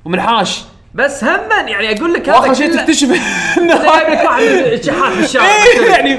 ومنحاش بس هم يعني أقول لك واخر هذا شيء كله- تكتشف إنه جايب لك واحد من الشحات في الشارع إيه، يعني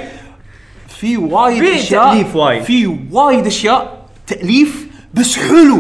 في وايد في أشياء تأليف وايد. في وايد أشياء تأليف بس حلو.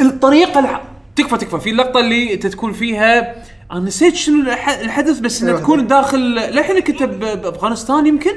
الطريقة الح... تكفى تكفى. في اللقطه اللي انت تكون فيها أنا نسيت شنو الح- الحدث بس انه أيوة. تكون داخل للحين كنت ب- بأفغانستان يمكن؟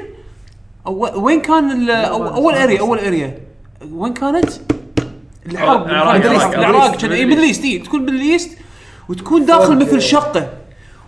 أو وين كان ال- أو أول area أول area وين كانت؟ الحرب العراق، العراق كان اي East إي، تكون Middle East وتكون داخل مثل شقة.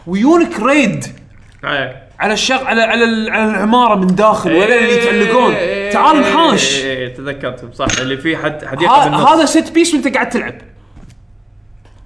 ويونك ريد. إيه. على الشق على على ال- على العمارة من داخل ولا اللي يتعلقون. إيه، تعال إيه، نحاش إيه، إيه، تذكرتهم صح. اللي فيه حد حديقه ه- بالنص. هذا ست بيس وانت قاعد تلعب.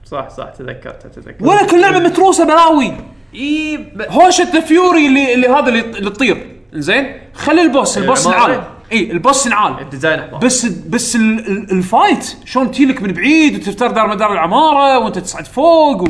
صح صح تذكرت تذكرت ولا كل لعبة متروسة بلاوي. اي ب... هوشه ذا فيوري اللي, اللي هذا اللي, اللي تطير زين؟ خلي البوس البوس العمارة. نعال اي البوس نعال الديزاين بس بس ال- ال- الفايت شلون تجيلك من بعيد وتفتر دار مدار العمارة وانت تصعد فوق و...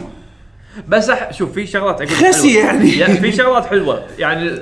بس أح... شوف في شغلات أقول خسي. يعني. يعني في شغلات حلوة يعني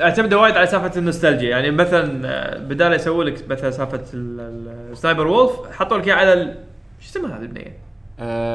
أعتمد وايد على سالفة النوستالجيا يعني مثلا آه، بدال يسوي لك مثلا سالفة ال- ال- ال Sniper Wolf حطوا لك على ال... شو اسمها هذه البنية؟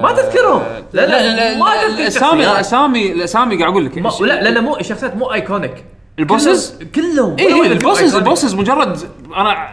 ما تذكرهم. لا، لا، ما تذكر الاسامي الشخصيات. الاسامي الاسامي قاعد أقول لك ما... لا لأن مو الشخصيات مو iconic ال bosses كلهم اي البوسز. ال bosses مجرد أنا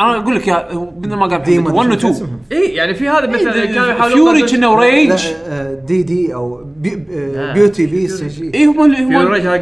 أنا أقول لك يا مثل ما قال ديمون 1 و شو 2 اسمهم؟ اي يعني في هذا مثلا إيه، كانوا يحاولون فيوري كنا وريج لا، دي دي أو بي. بيوتي بيست شيء اي هم هم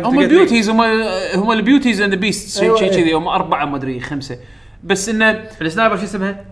هم البيوتيز هم هم البيوتيز اند بيست شيء أيوة، شيء إيه. كذي هم أربعة ما أدري خمسة بس انه السنايبر شو اسمها؟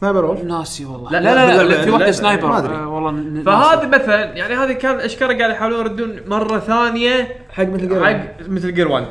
سنايبر وولف ناسي والله لا، لا لا, لا, باللعبة- لا في واحدة لا، سنايبر ما. آه، والله فهذا. مثلا يعني هذه كان اشكره قاعد يحاولون يردون مرة ثانية حق مثل جير حق مثل جير 1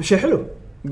شيء حلو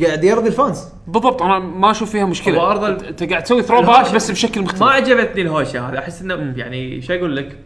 قاعد يرضي ال fans. بالضبط أنا ما أشوف فيها مشكلة. هو أرض ال- أنت أنت قاعد تسوي throwback بس بشكل ما مختلف عجبتني الهوشة هذه. أحس إنه يعني شو أقول لك؟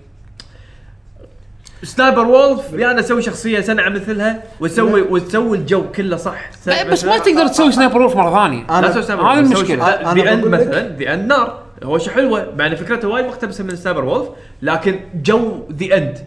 Sniper Wolf يا أنا أسوي شخصية سنعة مثلها وتسوي وتسوي الجو كله صح. لا، بس ما تقدر تسوي Sniper Wolf مرة ثانية. لا تسوي Sniper هذه Wolf، المشكلة. أنا The End بقول لك- مثلا The End نار. هوشة حلوة مع إن فكرته وايد مقتبسة من Sniper Wolf لكن جو The End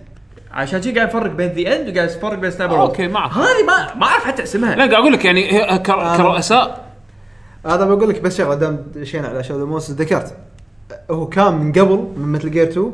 عشان شي قاعد يفرق بين The End وقاعد يفرق بين Sniper أوكي، معك. هذه ما ما أعرف حتى اسمها. لا قاعد أقول لك يعني هي- كر- كرؤساء. هذا بقول لك بس شغله دام دشينا على Shadow Moses ذكرت. هو كان من قبل من Metal Gear 2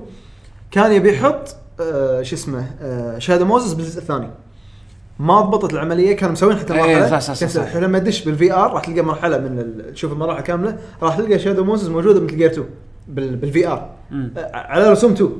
كان يبي يحط آه شو اسمه آه Shadow Moses بالجزء الثاني. ما ضبطت العملية كانوا مسوين حتى إيه، مرحله صح، صح، صح، كان صح. لما تدش بال VR راح تلقى مرحلة من ال- تشوف المراحل كاملة راح تلقى Shadow Moses موجودة Metal Gear 2 بال بالفي ار آه على رسوم 2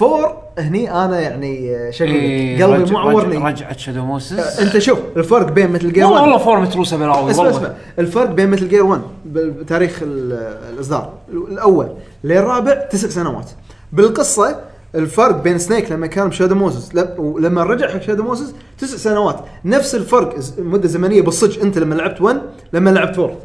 فور هني أنا يعني أقول إيه، قلبي معورني رج- رجعت شادو موسس آه، أنت شوف الفرق بين مثل جير والله 1 والله فور متروسة بلاوي اسمع اسمع. الفرق بين مثل جير 1 بتاريخ ال- الإصدار. الأول للرابع تسع سنوات. بالقصة الفرق بين سنيك لما كان بشادو موسس لم- ولما رجع حق شادو موسس تسع سنوات. نفس الفرق مدة زمنية بالصج أنت لما لعبت 1 لما لعبت 4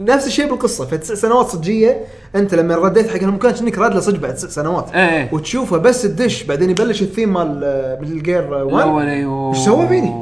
نفس الشيء بالقصة. فتسع سنوات صجية أنت لما رديت حق المكان كأنك راد له صج بعد تسع سنوات. إيه، إيه. وتشوفه بس تدش بعدين يبلش الثيم مال آه، Metal Gear 1 الأول أيوه إيش سوى فيني؟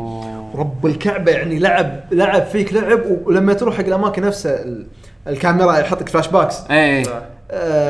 رب الكعبة يعني لعب لعب فيك لعب ولما تروح حق الأماكن نفسها ال- الكاميرا يحطك flashbacks. إيه آه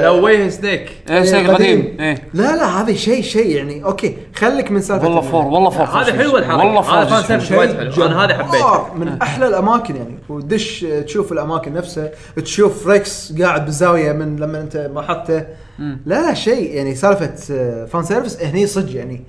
لو وجه Snake إيه Snake قديم إيه لا لا هذا شيء شيء يعني أوكي خليك من سالفة والله ال- four وال four هذا four. حلوة الحركة. والله هذا four fan شيء. service. وايد حلو. أنا هذا حبيته. من أحلى الأماكن يعني ودش آه، تشوف الأماكن نفسها تشوف Rex قاعد بالزاوية من لما أنت ما حطه لا لا شيء يعني سالفة آه، fan service هني صدق يعني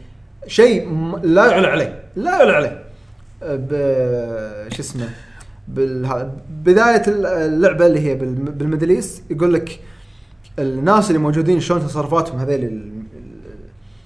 شيء لا يعلى عليه لا يعلى عليه آه، ب شو اسمه بداية اللعبة اللي هي بالم- بال Middle East يقول لك الناس اللي موجودين شلون تصرفاتهم هذيل ال-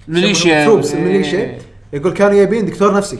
ال- ميليشيا. troops إيه. الميليشيا يقول كانوا يبين دكتور نفسي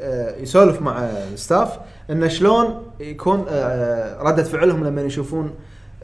آه، يسولف مع ال staff إنه شلون يكون آه، ردة فعلهم لما يشوفون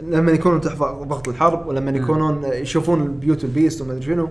لما يكونون تحت ضغط الحرب ولما يكونون يشوفون ال beauty ال beast وما أدري شنو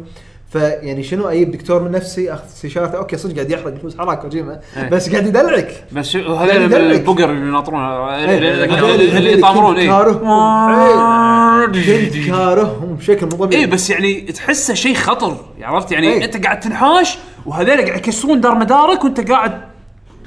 فيعني شنو أجيب دكتور من نفسي أخذ استشارته أوكي صدق قاعد يحرق فلوس حراك كوجيما إيه. بس قاعد يدلعك. بس شو- هذول. البقر اللي يناطرون إيه، اللي- اللي هذول يطامرون إيه. كارههم. إيه. كنت كارههم بشكل مو طبيعي. إيه بس يعني تحسه شيء خطر عرفت؟ يعني إيه. أنت قاعد تنحاش وهذول قاعد يكسرون دار مدارك وأنت قاعد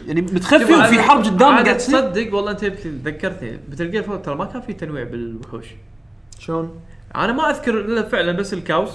يعني متخفي وفي حرب قدامك قاعد تصدق؟ والله أنت ذكرتني. 4 ترى ما كان في تنويع بالوحوش. شلون؟ أنا ما أذكر إلا فعلا بس ال cows.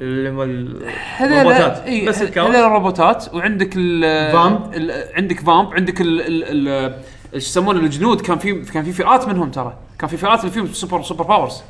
اللي هم ال- هذول الروبوتات. إي بس ال cows هذول الروبوتات وعندك ال Vamp. ال- عندك Vamp عندك ال ال ال إيش يسمونه الجنود. كان في كان في فئات منهم ترى. كان في فئات اللي فيهم super super powers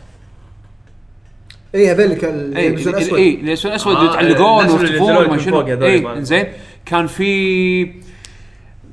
إي هذول اللي كان اللي إي يلبسون أسود. إي اللي يلبسون أسود آه، يتعلقون الناس اللي ويختفون ينزلون وما من شنو. فوق هذول إي مال- زين. كان في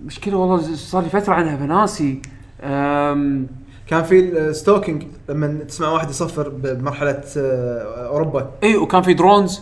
مشكله والله صار لي فترة عنها بناسي. أم، كان في ال stalking لما تسمع واحد يصفر بمرحلة آه، أوروبا. اي وكان في drones.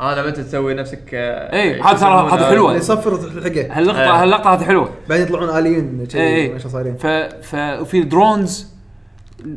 آه لما انت تسوي نفسك آه، إيه، شو هذا ترى-؟ هذا حلوة. اللي يصفر تلحقه. هاللقطه إيه. هاللقطة هذه حلوة. بعدين يطلعون اليين اي اي صايرين. ف ف وفي ال drones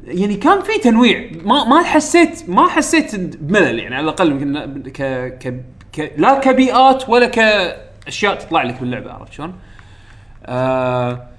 يعني كان في تنويع. ما ما حسيت ما حسيت بملل. يعني على الأقل يمكن ك ك ك لا كبيئات ولا كأشياء تطلع لك باللعبة عرفت شلون؟ آه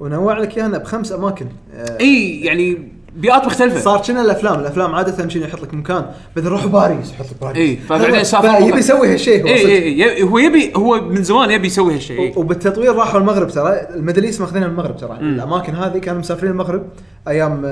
ونوع لك إياها بخمس أماكن. آه، إي يعني بيئات مختلفة. صار كنا الأفلام الأفلام عادة شنو يحط لك مكان؟ بعدين روح باريس يحط لك باريس. إي، فبعدين سافر يبي. يسوي هالشيء هو إي. إي إي هو يبي هو من زمان يبي يسوي هالشيء. إي. وبالتطوير راحوا المغرب ترى. ال Middle East ماخذينها من المغرب ترى. الأماكن هذه كانوا مسافرين المغرب أيام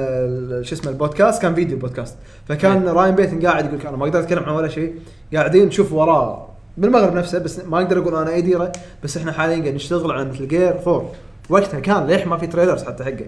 شو اسمه البودكاست كان فيديو بودكاست. فكان Ryan Payton قاعد يقول أنا ما أقدر أتكلم عن ولا شيء. قاعدين نشوف وراه بالمغرب نفسه بس ما أقدر أقول أنا أي ديرة بس إحنا حاليا قاعد نشتغل على Metal Gear 4 وقتها كان ليش ما في trailers حتى حقه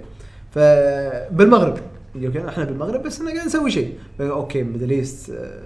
فبالمغرب يقول كان إحنا بالمغرب بس إحنا قاعد نسوي شيء أوكي Middle East آه،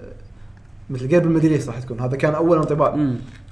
مثل جير بالميدل ايست راح تكون هذا كان أول انطباع.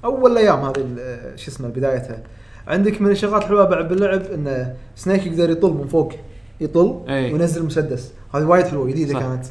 أول أيام هذه ال- شو اسمه بدايتها عندك من الشغلات الحلوة بعد باللعب إن سنيك يقدر يطل من فوق يطل إي. وينزل مسدس هذه وايد حلوة جديدة. كانت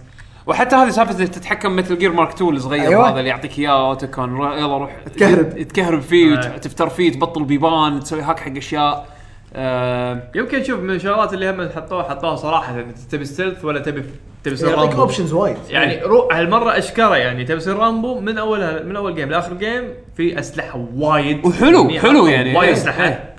وحتى هذه سالفه اللي تتحكم Metal Gear Mark 2 الصغير أيوة. هذا اللي يعطيك اياه Otacon رو- يلا روح تكهرب. تكهرب فيه أيوة. تفتر فيه تبطل بيبان تسوي هاك حق أشياء آه يمكن شوف من الشغلات اللي هم حطوها حطوها صراحة تبي stealth ولا تبي تبي تصير يعطيك رامبو options وايد يعني رو هالمرة إشكرة يعني تبي تصير رامبو من أول من أول game لآخر game في أسلحة وايد وحلو يعني حلو يعني وايد إيه، أسلحة إيه.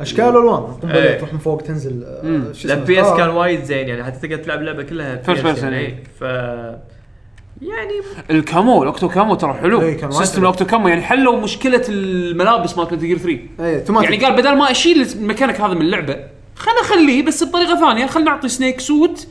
أشكال والوان إيه. تروح من فوق تنزل اسمه؟ ال FPS. كان وايد زين يعني حتى تقدر تلعب اللعبة كلها person، يعني إيه. ف يعني ال camo ال OctoCamo ترى حلو. إيه، كان وايد system حلو. ال OctoCamo يعني حلوا مشكلة الملابس مالت Metal Gear 3 إيه توماتيك. يعني قال بدل ما أشيل الميكانيك هذا من اللعبة خلنا اخليه بس بطريقة ثانية خلنا نعطي سنيك suit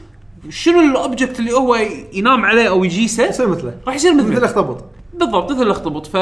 شنو ال object اللي هو ينام عليه أو يجيسه؟ يصير مثله. راح يصير مثل مثله الاخطبوط. بالضبط مثل الاخطبوط. ف...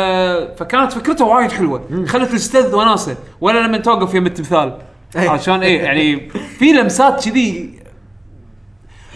فكانت فكرته وايد حلوة. خلت ال stealth وناسة. ولا لما توقف يم التمثال. أي. عشان إيه يعني في لمسات كذي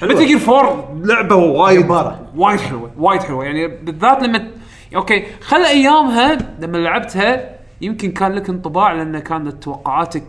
Metal Gear 4 لعبة وايد جبارة. وايد حلوة وايد حلوة. يعني بالذات لما okay خل أيامها لما لعبتها يمكن كان لك انطباع لأن كانت توقعاتك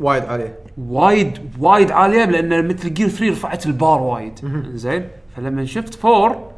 وايد عليه وايد وايد عالية لأن مثل جير 3 رفعت البار وايد. زين فلما شفت 4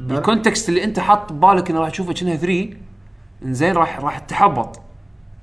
بال context اللي أنت حاط ببالك إنه راح تشوفه كأنها 3 زين راح راح تحبط.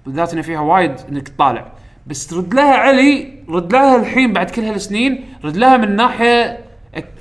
بالذات ان فيها وايد إنك تطالع. بس ترد لها علي رد لها الحين بعد كل هالسنين رد لها من ناحية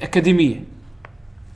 أكاديمية.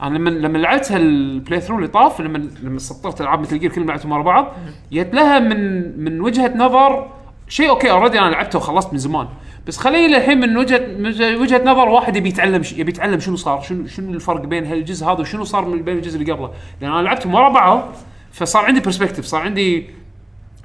أنا لما لما لعبت هال playthrough اللي طاف لما لما سطرت ألعاب Metal Gear كلهم لعبتهم ورا بعض جت لها من من وجهة نظر شيء okay already أنا لعبته وخلصت من زمان. بس خليني الحين من وجهه من وجهة نظر واحد يبي يتعلم يبي يتعلم شنو صار شنو شنو الفرق بين هالجزء هذا وشنو صار من بين الجزء اللي قبله. لأن أنا لعبتهم ورا بعض فصار عندي perspective صار عندي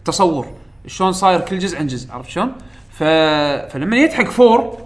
تصور. شلون صاير كل جزء عن جزء عرفت شلون؟ ف... فلما جيت حق four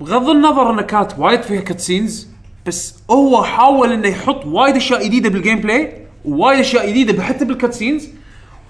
بغض النظر انها كانت وايد فيها cutscenes بس هو حاول إنه يحط وايد أشياء جديدة بال gameplay ووايد أشياء جديدة حتى بال cutscenes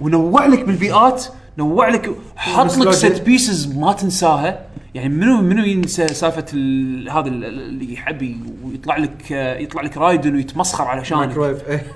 ونوع لك بالبيئات نوع لك حط لك. set pieces ما تنساها يعني منو منو ينسى سالفة ال- هذا ال- اللي يحبي ويطلع لك يطلع لك رايدن ويتمسخر علشانك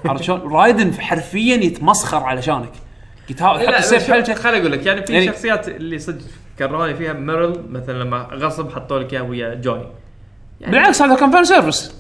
عرفت شلون؟ رايدن حرفيا يتمسخر علشانك لا يحط لا السيف حلجه خليني أقول لك يعني في يعني- شخصيات اللي صدق كرهوني فيها ميرل مثلا لما غصب حطوا لك إياه ويا جوني يعني بالعكس هذا كان fan service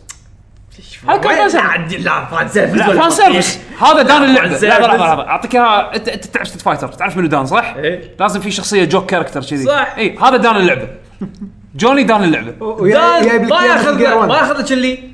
هذا كان فان سيرفس لا فان لا ولا فان سيرفس هذا دان اللعبة. لحظه لحظه أعطيك إياها انت أنت تعرف ستيت فايتر تعرف منو دان صح؟ إيه. لازم في شخصية جوك كاركتر كذي. صح. اي هذا دان اللعبة. جوني دان اللعبة. دان ما ياخذ. ما ياخذ لك اللي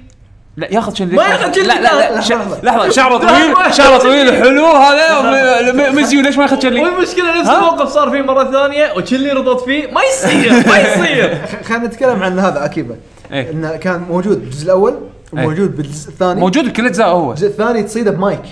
لا ياخذ شن ما ياخذ. شن لا لا لا لحظة. لحظة شعره طويل شعره طويل حلو هذا مزيو ليش ما ياخذ شن والمشكلة نفس؟ الموقف صار فيه مرة ثانية وتشيلي رضت فيه. ما يصير ما يصير. خلينا نتكلم عن هذا اكيبا إيه. انه كان موجود بالجزء الأول وموجود بالجزء الثاني. موجود بكل أجزاء هو. الجزء الثاني تصيده بمايك.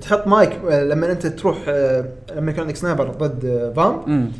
تحط مايك آه، لما أنت تروح آه، لما عندك sniper ضد آه، فامب.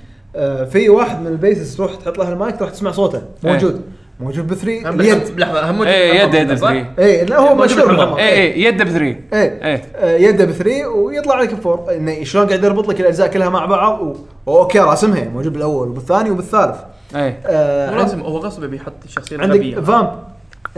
في واحد من ال bases تروح تحط له المايك راح تسمع صوته. موجود. موجود ب three. اليد لحظة هم إيه يد بالحمام، يد صح؟ ب three. إيه لا هو مشهور إيه يده ب three. إيه إيه. آه، يده ب three ويطلع لك four انه شلون قاعد يربط لك الأجزاء كلها مع بعض؟ و... okay راسمها. موجود بالأول وبالثاني وبالثالث. إيه. آه مو لازم هو غصب يبي يحط الشخصيه عندك الغبيه فامب.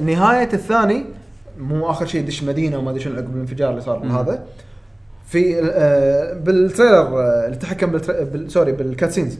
نهاية الثاني مو آخر شيء دش مدينة وما أدري شنو عقب الانفجار اللي صار هذا. في آه بال trailer آه اللي تحكم بالتر... بال... sorry بال cutscenes.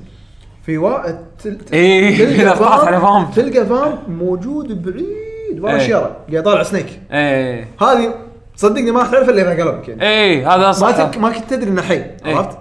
في واحد تل... إيه، تلقى لقطات على فامب. تلقى فامب موجود بعيد ورا إيه. الشارع قاعد يطالع سنيك إيه هذه صدقني ما تعرف إلا اذا قلبك يعني إيه هذا ما صح تك... ما كنت تدري إنه حي إيه. عرفت؟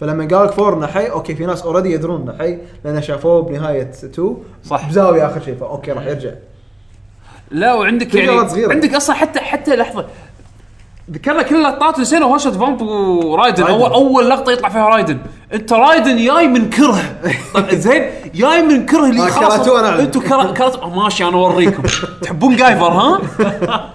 فلما قال لك four إنه حي okay في ناس already يدرون إنه حي لأن شافوه بنهاية 2 صح. بزاوية آخر شيء ف okay راح يرجع لا وعندك يعني صغيرة. عندك أصلا حتى حتى لحظة ذكرنا كل اللقطات نسينا هوشه فامب ورايدن رايدن. اول أول لقطة يطلع فيها رايدن أنت رايدن جاي من كره طيب زين جاي من كره اللي آه، خلاص كرهتوه أنا. أنتم كره كرهت آه، ماشي أنا أوريكم تحبون جايفر ها؟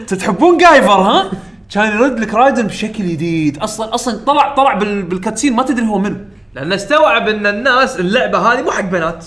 أنتوا تحبون جايفر ها؟ كان يرد لك رايدن بشكل جديد أصلا أصلا طلع طلع بال- بال cutscene ما تدري هو منو لأنه استوعب إن الناس اللعبة هذه مو حق بنات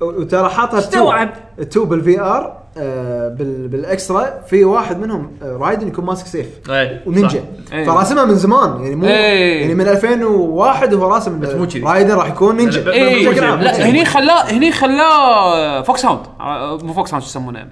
وترى حاطها استوعب. ال two بال VR آه بال بال extra في واحد منهم آه رايدن يكون ماسك سيف إيه ونينجا إيه. فراسمها من زمان يعني مو إيه. يعني من 2001 وهو راسم. رايدن راح يكون نينجا لا، لا، بشكل عام، لا بشكل هني. خلاه هني خلاه فوكس هاوند آه، مو فوكس هاوند شو يسمونه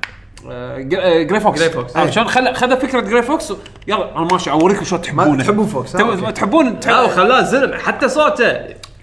ج- جراي فوكس جراي فوكس. عرفت. شلون؟ خذ خذ فكرة جراي فوكس و- يلا أنا ماشي اوريكم شلون تحبونه تحبون فوكس،. تحبون لا تحب- وخلاه زلم حتى صوته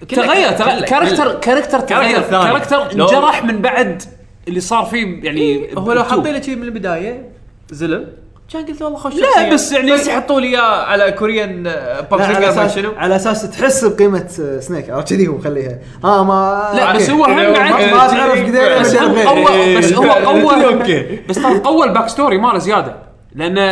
تغير تغير كاركتر كاركتر تغير ثاني. كاركتر انجرح من بعد اللي صار فيه يعني هو لو. حاطين له شيء من البداية زلم كان قلت والله خوش لا،. بس يعني- بس يحطوا لي إياه على كوريان باب لا على شنو على أساس تحس بقيمة آه، سنيك عرفت كذي هو مخليها ها ما لا بس. هو هم ما- بعد ما تعرف قديش بس هو. قوى بس هو قوى أوكي. بس ترى قوى ال back story ماله زيادة لأنه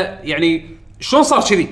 يعني شلون صار كذي؟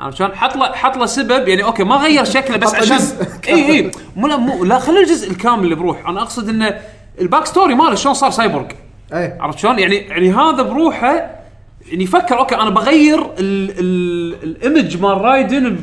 عرفت شلون؟ حط له حط له سبب يعني okay ما غير شكله بس عشان. إي إي مو لا مو لا خلي الجزء الكامل اللي بروح أنا أقصد إنه ال back story ماله شلون صار سايبورغ إي عرفت شلون؟ يعني يعني هذا بروحه يعني يفكر okay أنا بغير ال ال ال image مال رايدن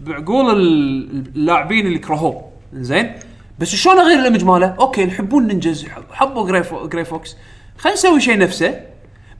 بعقول ال- اللاعبين اللي كرهوه زين بس شلون أغير ال image ماله؟ okay يحبون ninjas يحب- حبوا جراي, فو جراي فوكس خلينا نسوي شيء نفسه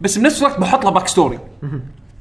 بس بنفس الوقت بحط له back story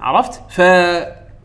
عرفت؟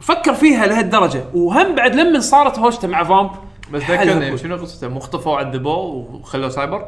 ففكر فيها لهالدرجة. وهم بعد لما صارت هوشته مع فامب بس ذكرني. شنو قصته؟ مختفوا عذبوه وخلوه سايبر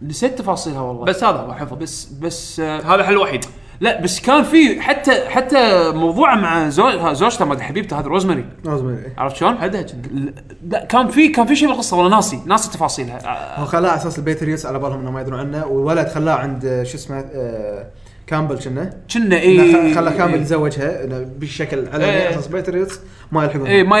نسيت تفاصيلها والله. بس هذا هو حفظ. بس بس آه، هذا الحل الوحيد لا بس كان في حتى حتى موضوعه مع زو- زوجته ما حبيبته هذه روزماري روزماري. عرفت شلون؟ ل- لا كان في كان في شيء بالقصة والله ناسي ناسي تفاصيلها. آه، هو خلاه على أساس ال Patriots على بالهم إنهم ما يدرون عنه والولد خلاه عند آه، شو اسمه آه، كامبل كنا. كنا اي خلى كامبل يتزوجها إنه بشكل علني إيه. على أساس Patriots ما يلحقون. اي ما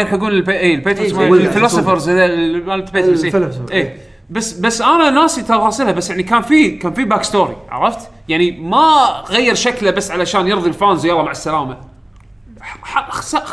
يلحقون البي... اي ال Patriots إيه، ال philosophers مال ال Patriots الفلسفة، اي إيه. بس بس أنا ناسي تفاصيلها بس يعني كان في كان في back story عرفت؟ يعني ما غير شكله بس علشان يرضي ال fans يلا مع السلامة.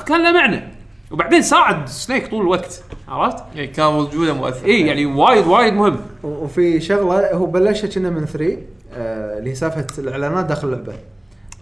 كان له معنى وبعدين ساعد سنيك طول الوقت عرفت؟ يعني كان وجوده مؤثر اي يعني وايد وايد مهم. و- وفي شغلة هو بلشها كنا من 3 آه، اللي هي سالفه الإعلانات داخل اللعبة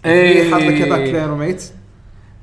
إيه. حاط لك هذاك كليروميت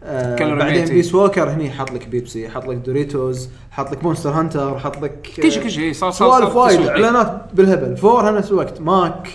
آه كليروميت، بعدين. بيس ووكر هني حط لك بيبسي حط لك دوريتوز حط لك مونستر هانتر حط لك كل شيء كل شيء صار صار سوالف وايد. إعلانات بالهبل فور نفس الوقت ماك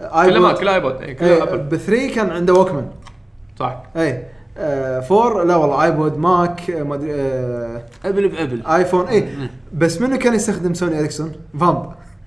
آه، ايبود كله ايبود إيه، كله ابل ب 3 كان عنده ووكمان صح إي آه فور لا والله ايبود ماك آه، ما أدري آه ابل بابل ايفون إي بس منو كان يستخدم سوني اريكسون؟ فامب.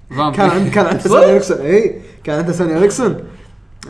كان عنده كان عنده سوني إريكسون. اي كان عنده سوني إريكسون.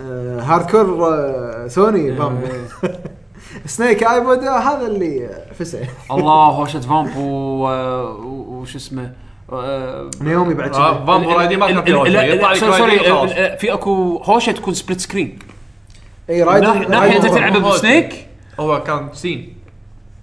آه هاردكور آه سوني. فامب سنيك ايبود آه هذا اللي آه، فسع. الله هوشة فامب و- وش اسمه آه، نيومي بعد آه،. فامب رايدي ما يطلع لك سوري رايدي في أكو هوشه تكون سبليت سكرين اي رايدن ناحيه. تلعب. بسنيك؟ هو كان scene.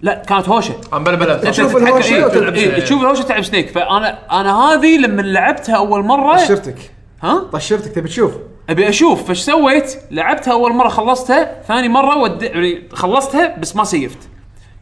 لا كانت هوشة. عم بلا بلا. تشوف الهوشة. إيه، وتلعب إيه، سنيك. تشوف الهوشة تلعب سنيك. فأنا أنا هذه لما لعبتها أول مره طشرتك. ها؟ طشرتك تبي تشوف؟ أبي أشوف. فايش سويت؟ لعبتها أول مرة خلصتها. ثاني مرة ود... يعني خلصتها بس ما save ت.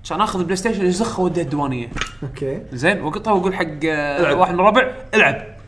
عشان آخذ ال PlayStation يزخه ودي الديوانية. okay. زين وقطها واقول حق آه،. واحد من الربع العب.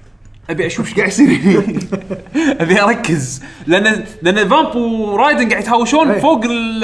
أبي أشوف إيش قاعد يصير. أبي أركز لأن لأن فامب ورايدن قاعد يتهاوشون أي. فوق ال-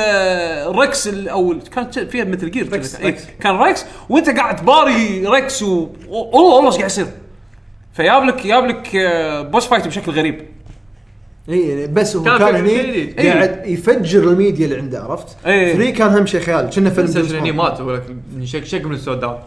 الركس ال- أو ال- كانت فيها مثل جير ركس،. إي، ركس. كان ركس وأنت قاعد تباري ركس و والله والله إيش قاعد يصير فياب لك ياب لك آه، بوس فايت بشكل غريب اي يعني بس هو كان كان هني جديد. قاعد يفجر الميديا اللي عنده عرفت؟ إيه. 3 كان هم شيء خيال كنا فيلم جيمس ستيشن هني بوند. مات لك شك شك من السود داون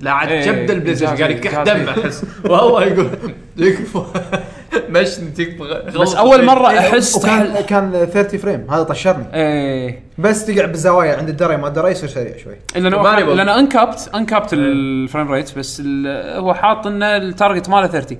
لا عاد إيه، جبد البلاي ستيشن قاعد يكح. دمه احس والله يقول يكفو مش تبغى بس أول مرة إيه، أحس وكان تحل... كان 30 فريم هذا طشرني. إيه. بس تقعد بالزوايا عند الدري ما الدري يصير سريع شوي. لأنه Variable. لأنه انكابت انكابت الفريم ريت بس ال- هو حاط إنه التارجت ماله 30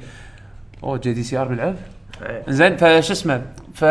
أوه جي دي سي ار بيلعب. زين فش اسمه؟ ف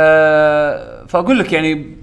فأقول لك يعني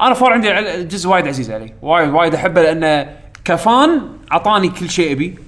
أنا فور عندي جزء وايد عزيز علي. وايد وايد أحبه لأنه كفان أعطاني كل شيء أبي.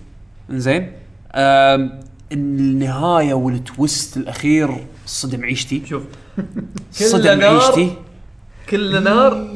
زين النهاية وال twist الأخير صدم عيشتي. شوف. صدم نار. عيشتي. كل نار.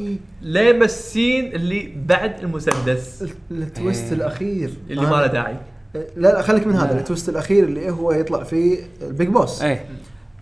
لين ال scene اللي بعد المسدس. ال twist إيه. الأخير. اللي ما له داعي. لا لا خليك من هذا. ال twist الأخير اللي هو يطلع فيه ال Big Boss. إيه.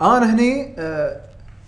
أنا هني آه،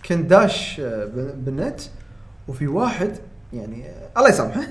كنت داش آه، بال- بالنت وفي واحد يعني آه، الله يسامحه.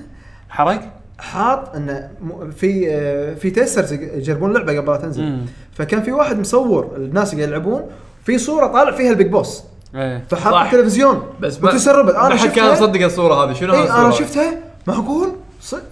حرق؟ حاط إنه في آه، في testers يجربون لعبة قبل لا تنزل. مم. فكان في واحد مصور الناس اللي يلعبون في صورة طالع فيها ال Big Boss. إيه. فحاط. التلفزيون. بس وتسربت أنا ما حد كان شفتها. مصدق الصورة هذه. شنو اي أنا؟ شفتها. معقول؟ صدق.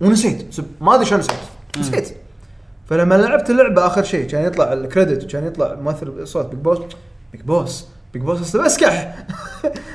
ونسيت. ما أدري شلون نسيت. نسيت. فلما لعبت اللعبة آخر شيء كان يطلع ال credit وكان يطلع ممثل صوت Big Boss. Big Boss. Big Boss بسكح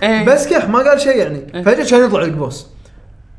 إيه. بسكح ما قال شيء يعني. فجأة كان يطلع Big Boss.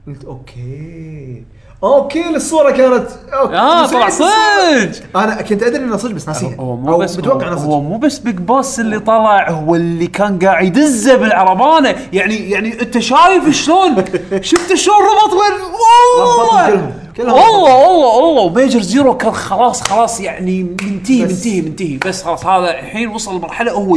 قلت okay. okay الصورة كانت okay. آه طلع. صدق. أنا كنت أدري إنه صدق بس ناسيها هو مو بس متوقع إنه هو مو بس Big Boss اللي طلع هو اللي كان قاعد يدزه بالعربانة. يعني يعني أنت شايف شلون؟ شفت شلون ربط وين؟ والله. والله والله والله. و Major Zero كان خلاص خلاص يعني منتهي منتهي منتهي. بس خلاص هذا الحين وصل لمرحلة هو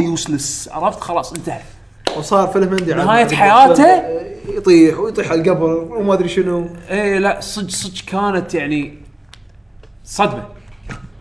useless عرفت؟ خلاص انتهى. وصار فيلم هندي عن- نهاية حياته؟ يطيح ويطيح على القبر وما أدري شنو. إيه لا صدق صدق كانت يعني صدمة.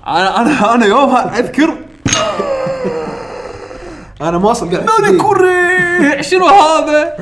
أنا أنا أنا يومها أذكر. أنا ما واصل قاعد أنا كوري. شنو هذا؟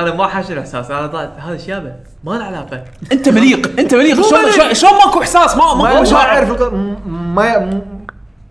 أنا ما حاشني الاحساس أنا طلعت هذا شيابه ما له علاقة. أنت مليق أنت مليق. شلون شلون- ماكو إحساس؟ ما ما أعرف ما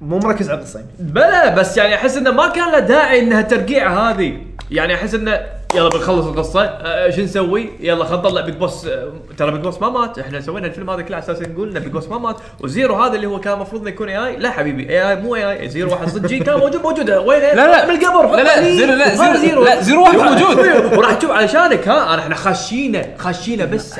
مو مركز على القصة. بلا بس يعني أحس إنه ما كان له داعي إنها ترقيعه هذه. يعني أحس إنه يلا بنخلص القصة. أه شو نسوي؟ يلا خلينا نطلع Big Boss أه ترى Big Boss ما مات. إحنا سوينا الفيلم هذا كله على أساس نقول ان Big Boss ما مات. و Zero هذا اللي هو كان المفروض إنه يكون اي اي لا حبيبي اي اي مو اي اي Zero واحد صدقي كان موجود موجود. وين لا لا. بالقبر لا لا Zero لا هذا Zero لا Zero واحد موجود. وراح تشوف علشانك ها. أنا إحنا خاشينه خاشينه بس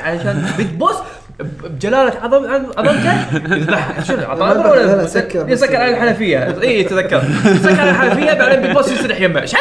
علشان Big Boss بجلالة عظم عظمته؟ يذبح شنو؟ أمر ولا لا، لا، سكر. يسكر على الحنفية. إي تذكر. يسكر على الحنفية بعدين بيج بوس يسرح يمه. شل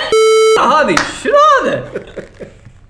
هذه؟ شنو هذا؟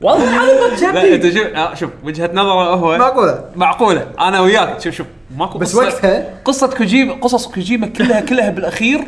والله العظيم ما لا أنت تشبي شوف آه، شوف وجهة نظره هو معقولة؟ معقولة. أنا وياك. شوف شوف ماكو بس قصة- وقتها- قصة كوجيما قصص كوجيما كلها كلها بالأخير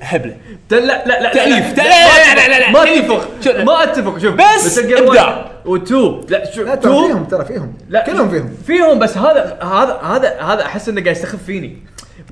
هبله لا لا لا لا تأليف. لا، لا، لا، لا، لا، لا. ما. اتفق. ما أتفق. شوف بس. 1 و2 لا شوف لا ترى 2 فيهم ترى فيهم. لا كلهم فيهم. فيهم بس هذا هذا هذا هذا أحس إنه قاعد يستخف فيني.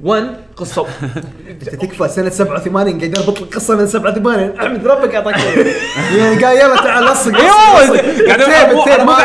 1 قصة. أنت تكفى سنة 87 قاعد يربط لك قصة من 87 أحمد ربك اعطاك يعني قال يلا تعال لصق اي والله قاعد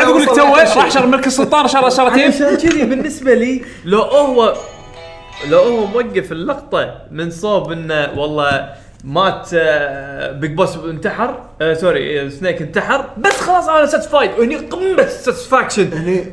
أقول لك تو. راح شر ملك السلطان شر شرتين عشان كذي بالنسبة لي لو هو لو هو موقف اللقطة من صوب إنه والله مات آه، Big Boss انتحر آه sorry آه، Snake انتحر بس خلاص أنا satisfied وهني قمة satisfaction هني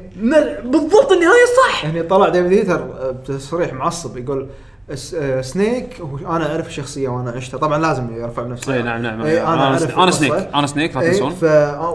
بالضبط النهاية صح. هني طلع ديفيد هيتر بتصريح معصب يقول س- آه، سنيك هو أنا أعرف الشخصيه وأنا عشتها. طبعا لازم يرفع بنفسه إي نعم نعم إيه، أنا أعرف أنا القصة. سنيك أنا سنيك لا إيه، تنسون. ف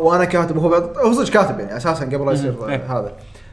وأنا كاتب وهو بعد- هو صدق كاتب يعني أساسا قبل لا يصير إيه. آه، هذا.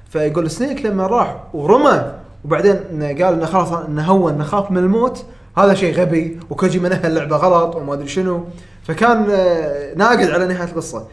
فيقول سنيك لما راح ورمى وبعدين قال إنه خلاص إنه هو إنه خاف من الموت. هذا شيء غبي وكوجيما نهى اللعبة غلط وما أدري شنو. فكان آه، ناقد على نهاية القصة.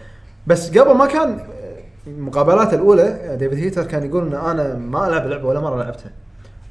بس قبل ما كان آه، مقابلاته الأولى آه، ديفيد هيتر كان يقول ان أنا ما ألعب اللعبه ولا مرة لعبتها.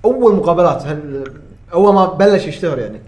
أول مقابلات أول ما بلش يشتهر يعني.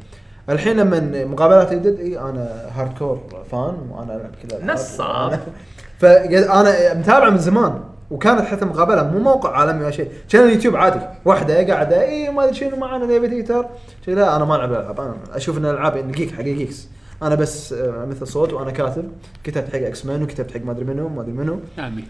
الحين لما مقابلات جدد إي أنا hardcore fan وأنا ألعب الألعاب. نصاب. فانا متابعه من زمان. وكانت حتى مقابلة مو موقع عالمي ولا شيء. كان اليوتيوب عادي. واحدة قاعدة إي ما أدري شنو معنا هيتر شي لا أنا ما ألعب الالعاب أنا أشوف إن الألعاب يعني جيك حق جيكس أنا بس آه، مثل صوت وأنا كاتب. كتبت حق X-Men وكتبت حق ما أدري منو ما أدري منو. نعم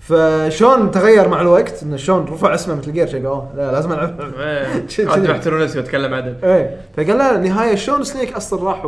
فشلون تغير مع الوقت انه شلون رفع اسمه Metal Gear شي أوه لا لازم ألعب. شي. محترم نفسي وأتكلم عدل إيه. فقال لا النهايه شلون سنيك أصلا راح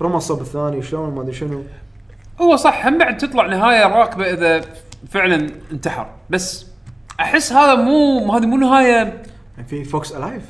ورمى الصوب الثاني شلون ما أدري شنو. هو صح هم بعد تطلع نهاية راكبة إذا فعلا انتحر. بس أحس هذا مو هذه مو نهاية. يعني في فوكس لايف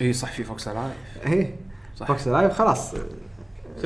إي صح في فوكس لايف إيه صح. فوكس الايف خلاص.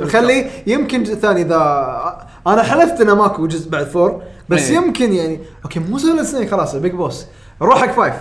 خليه يمكن جزء ثاني اذا أنا حلفت إنه ماكو جزء بعد four بس إيه. يمكن يعني أوكي مو Solid Snake خلاص ال Big Boss نروح حق five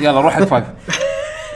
يلا روح حق five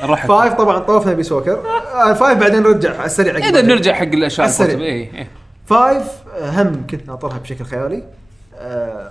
نروح حق five طبعا طوفنا Peace Walker آه، five بعدين نرجع على السريع إذا بنرجع حق الأشياء السريع. إي إي. five آه، هم كنت ناطرها بشكل خيالي. آه،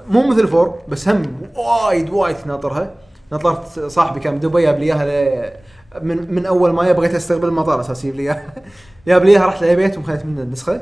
مو مثل four بس هم وايد وايد ناطرها. نطرت صاحبي كان بدبي جاب لي إياها من من أول ما بغيت أستقبل المطار أساس يجيب لي إياها. جاب لي إياها رحت للبيت وخذت منه النسخة.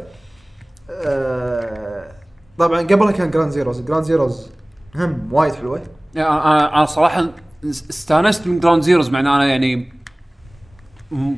آه، طبعا قبلها كان Ground Zeroes Ground Zeroes هم وايد حلوة. أنا أنا صراحة استانست من Ground Zeroes مع ان أنا يعني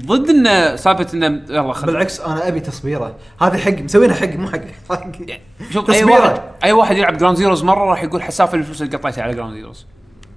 ضد إنه سالفة انه يلا خل بالعكس أنا أبي تصبيره. هذه حق مسوينها حق مو حق. حق شوف أي. واحد أي واحد يلعب Ground Zeroes مرة راح يقول حسافة الفلوس اللي قطيتها على Ground Zeroes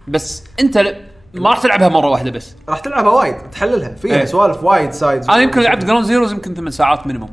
بس أنت ل- ما راح تلعبها مرة واحدة بس. راح تلعبها وايد تحللها. فيها إيه. سوالف وايد sides أنا يمكن لعبت Ground Zeroes يمكن ثمان ساعات minimum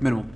minimum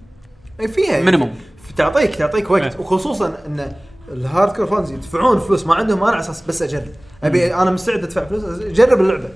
اي فيها. minimum. تعطيك تعطيك وقت. إيه. وخصوصا إن ال hardcore fans يدفعون فلوس ما عندهم مانع على أساس بس أجرب. ابي أنا مستعد أدفع فلوس أجرب اللعبة.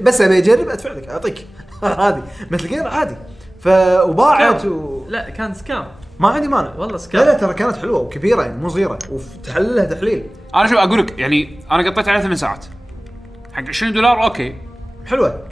بس ابي أجرب أدفع لك أعطيك. هذه. Metal Gear عادي. ف وباعت و... لا كان scam ما عندي مانع. والله لا scam لا ترى كانت حلوة وكبيرة يعني مو صغيرة. وتحللها تحليل. أنا شوف أقول لك يعني أنا قطيت عليها ثمان ساعات. حق 20 دولار أوكي. حلوة.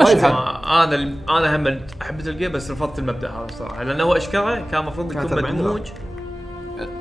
آه، أنا أنا هم احب Metal Gear بس رفضت المبدأ هذا الصراحه لأنه هو اشكره كان المفروض يكون 40 مدموج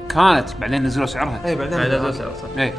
كانت بعدين نزلوا سعرها. اي بعدين بعد هذا سعر صح. اي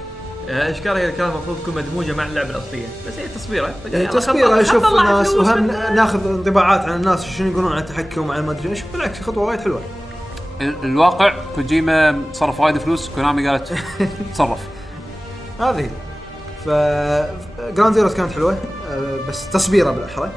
آه، اشكره هي كان المفروض تكون مدموجة مع اللعبة الأصلية. بس هي تصبيره يعني تصبيره أشوف الناس وهم ناخذ انطباعات عن الناس شنو يقولون عن التحكم وعن ما أدري شنو. بالعكس خطوة وايد حلوة. ال- الواقع كوجيما صرف وايد فلوس كونامي قالت تصرف هذه. هي. ف Ground Zeroes كانت حلوة آه، بس تصبيرة بالأحرى.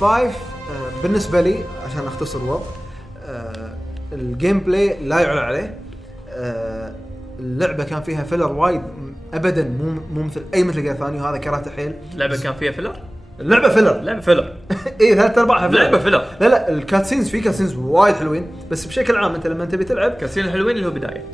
five آه، بالنسبة لي عشان أختصر الوضع ال gameplay لا يعلى عليه. اللعبة كان فيها filler وايد ابدا مو مو مثل أي Metal Gear ثاني وهذا كرهته حيل. لعبة كان فيها فيلر اللعبه فيلر لعبة filler اي ثلاث أرباعها filler لعبة filler لا لا ال cutscenes في cutscenes وايد حلوين بس بشكل عام أنت لما تبي تلعب cutscene الحلوين اللي هو بداية.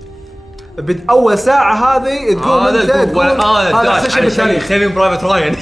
بد أول ساعة هذه تقوم أنت تقول هذا أحسن شيء بالتاريخ. Saving Private Ryan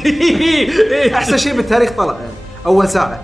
أحسن شيء بالتاريخ طلع يعني. أول ساعة.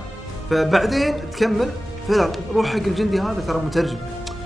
فبعدين تكمل. filler روح حق الجندي هذا ترى مترجم.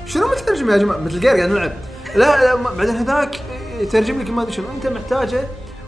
شنو مترجم يا جماعة؟ Metal Gear قاعد نلعب. لا, لا بعدين هذاك يترجم لك ما أدري شنو. أنت محتاجه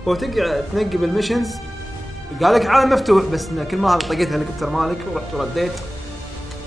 وتقعد تنقي بال missions قال لك عالم مفتوح بس إنه كل ما هذا طقيت الهليكوبتر مالك ورحت ورديت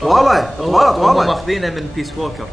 طواله طواله هم طواله ماخذينه من Peace Walker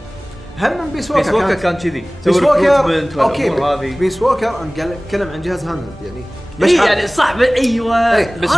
هم من Peace Walker Peace Walker كانت- كان كذي. Peace Walker أوكي هذه. Peace Walker أتكلم عن جهاز hand يعني. اي مشعل. يعني صح أيوه. إيه. بس بس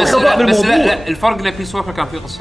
بس, لا بس لا, الفرق إن Peace Walker كان فيه قصة.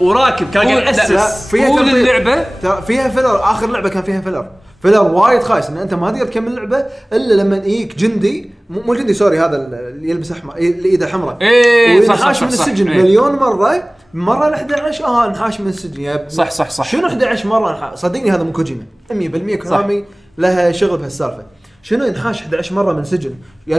وراكب كان قاعد لا يأسس. فيها. ترى فيها filler آخر لعبة كان فيها filler filler وايد خايس ان أنت ما تقدر تكمل اللعبه إلا لما يجيك جندي مو جندي sorry هذا اللي يلبس أحمر اللي إيده حمراء. إيه، صح، صح، صح، من صح، السجن إيه. مليون مرة مرة ال 11 آه انحاش من السجن يا. صح، صح، صح. شنو 11 مرة انحاش صدقني هذا مو كوجيما. 100% كونامي لها شغل بهالسالفة. شنو ينحاش 11 مرة من سجن يا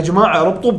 جماعة ربطوا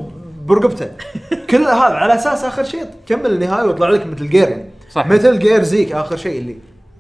برقبته. كل هذا على أساس آخر شيء تكمل النهاية ويطلع لك Metal Gear يعني. صح. Metal Gear زيك آخر شيء اللي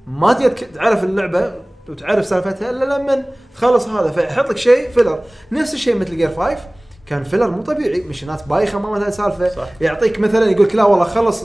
ما تقدر تعرف اللعبة وتعرف سالفتها الا لما تخلص هذا فيحط لك شيء filler نفس الشيء Metal Gear 5 كان filler مو طبيعي. mission ات بايخة ما لها سالفة. صح. يعطيك مثلا يقول لك لا والله خلص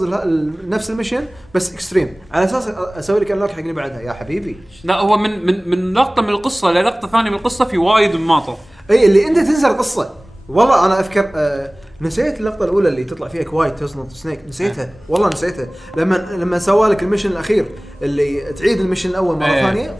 نفس ال mission بس extreme على أساس أسوي لك unlock حق اللي بعدها. يا حبيبي. لا هو من من من لقطه من القصة للقطه ثانية من القصة في وايد مماطل إي اللي أنت تنسى القصة. والله أنا أذكر آه نسيت اللقطة الأولى اللي تطلع فيها Quiet تصنط Snake نسيتها. والله نسيتها. لما لما سوى لك ال mission الأخير اللي تعيد ال mission الأول مرة إيه. ثانية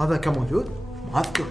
هذا كان موجود؟ ما أذكر.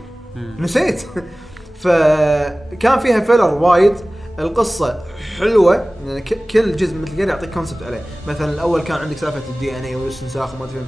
نسيت. فكان فيها filler وايد. القصة حلوة. يعني ك- كل جزء Metal Gear يعطيك concept عليه. مثلا الأول كان عندك سالفة ال DNA والاستنساخ وما أدري.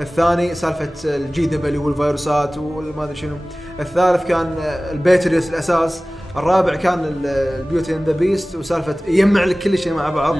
الثاني سالفة ال GW والفيروسات وما أدري شنو. الثالث كان ال Patriots الأساس. الرابع كان ال- ال Beauty and the Beast وسالفة يجمع لك كل شيء مع بعض.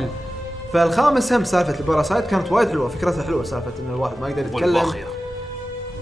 فالخامس هم سالفة ال parasite كانت وايد حلوة. فكرتها حلوة سالفة إن الواحد ما يقدر يتكلم. والباخية.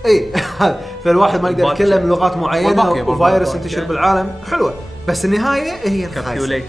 اي فالواحد ما يقدر. يتكلم لغات معينة وفيروس. ينتشر بالعالم. حلوة. بس النهاية هي الخايسة.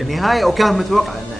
النهاية وكان متوقع إن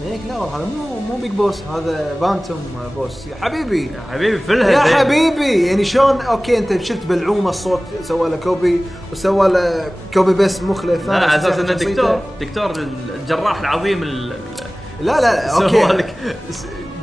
Snake لا والله هذا مو مو Big Boss هذا Phantom Boss يا حبيبي. يا حبيبي فلها يا. حبيبي. يعني شلون أوكي أنت شلت بلعومه الصوت سوى له copy وسوى له copy بس مخلف. لا لا على أساس إنه شخصيته. دكتور دكتور الجراح العظيم ال- لا لا أوكي.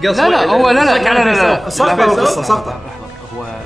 لا لا هو لا لا لا لا لا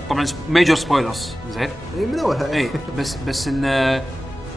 طبعا major spoilers زين؟ إي، من أولها. اي بس بس إن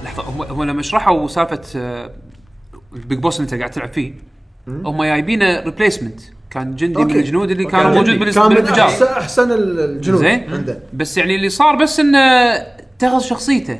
لحظة هم هم لما شرحوا سالفة آه، ال Big Boss اللي انت قاعد تلعب فيه هم جايبينه replacement كان جندي من أوكي. الجنود اللي كان موجود. بالس- كان من بالانفجار أحسن الجنود زين؟ عنده بس يعني اللي صار بس انه اتخذ شخصيته.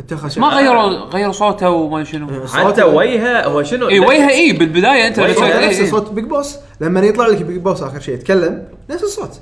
اتخذ ما غيروا غيروا صوته وما شنو. حتى وجهه. هو شنو؟ اي وجهه اي بالبداية أنت إيه، نفس. صوت Big Boss لما يطلع لك Big Boss آخر شيء يتكلم نفس الصوت.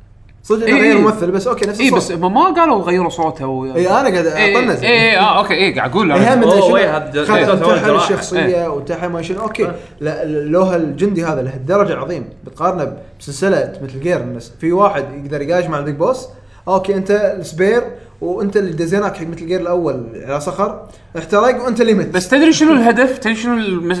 صدق إنه إي، غير إي. ممثل بس أوكي نفس اي الصوت بس هم ما قالوا غيروا صوته و... اي أنا قاعد اي أطنز اي اي آه أوكي اي قاعد أقول اي انتحل الجراحة. الشخصية وانتحل ما شنو أوكي لو الجندي هذا لهالدرجة عظيم بتقارنه بسلسلة Metal Gear الناس في واحد يقدر يقايش مع ال Big Boss أوكي أنت ال spare وأنت اللي دزيناك حق Metal Gear الأول على صخر احترق وأنت اللي مت بس تدري شنو الهدف؟ تدري شنو المس...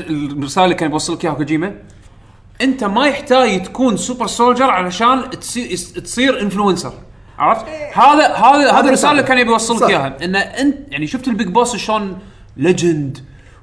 الرساله اللي كان بيوصلك إياها كوجيما؟ أنت ما يحتاج تكون super soldier علشان تصير تصير influencer عرفت؟ هذا هذا هذا الرسالة اللي كان يبي يوصلك. إياها. إن انت يعني شفت ال Big Boss شلون legend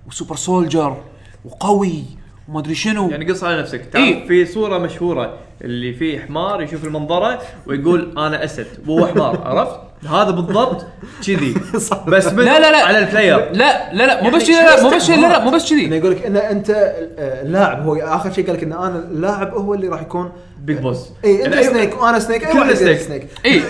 و super soldier وقوي ما ادري شنو. يعني قص على نفسك. تعرف إيه. في صورة مشهورة اللي فيه حمار يشوف المنظرة ويقول أنا أسد وهو حمار عرفت؟ هذا بالضبط كذي. بس من لا لا لا. على ال player لا لا لا. مو يعني بس كذي لا مو بس كذي لا لا مو بس انه كذي. يقول لك إن أنت آه، اللاعب هو آخر شيء قال لك إن أنا اللاعب هو اللي راح يكون Big Boss اي أنت يعني أي- Snake وأنا Snake أي كلنا واحد Snake. Snake اي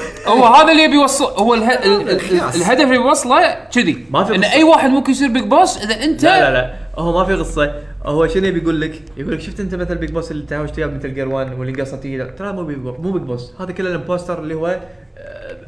هو هذا اللي يبي يوصل هو اله... الخياس. الهدف اللي يوصله كذي. ما في إن. أي واحد ممكن يصير Big Boss إذا أنت لا لا لا. هو ما في قصة. هو شنو يبي يقول لك؟ يقول لك شفت أنت مثل Big Boss اللي تهاوشت وياه Metal Gear 1 واللي قصت ايده ترى مو Big Boss مو Big Boss هذا كله ال imposter اللي هو آه،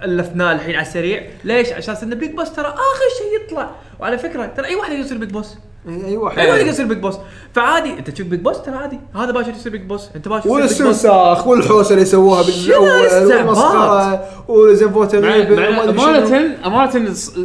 ألفناه الحين على السريع. ليش؟ عشان إنه Big Boss ترى آخر شيء يطلع. وعلى فكرة ترى أي واحد يقدر يصير Big Boss اي أي واحد. أي واحد يقدر يصير Big Boss فعادي أنت تشوف Big Boss ترى عادي. هذا باشر يصير Big Boss أنت باشر يصير Big Boss والاستنساخ والحوسة اللي سووها؟ والمسخرة وزنفوت. أمانة أمانة الص-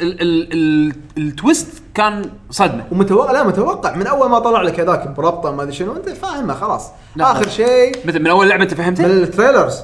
ال- ال- ال- ال twist كان صدمة. ومتوقع لا متوقع. من أول ما طلع لك هذاك بربطة ما أدري شنو أنت فاهمه خلاص. لا، آخر. شيء مثل من أول لعبة أنت من فهمتها؟ ال trailers.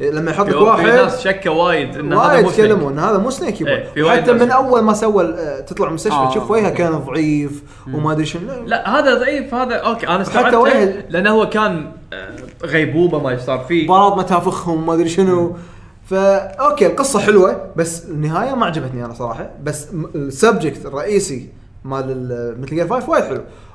لما يحط لك في في واحد ناس شكة وايد إن هذا وايد مو. ان هذا مو Snake إيه، يبا حتى. من أول ما سوى ال- تطلع من المستشفى آه. تشوف وجهه كان ضعيف وما أدري شنو. لا هذا ضعيف هذا أوكي أنا استوعبته وجه- لأنه هو كان آه، غيبوبة ما صار فيه. مباراة متافخهم ما أدري شنو. فا أوكي القصة حلوة بس النهاية ما عجبتني أنا صراحة. بس ال subject الرئيسي مال Metal Gear 5 وايد حلو.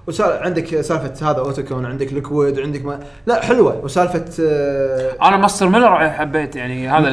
وسال عندك سالفة هذا Otacon عندك Liquid عندك ما لا حلوة. وسالفة آه، أنا Master Miller حبيت يعني هذا؟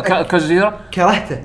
ك- كرهته.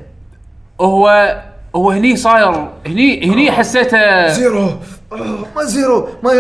هو هو هني صاير هني هني حسيته زيرو. آه، ما زيرو. ما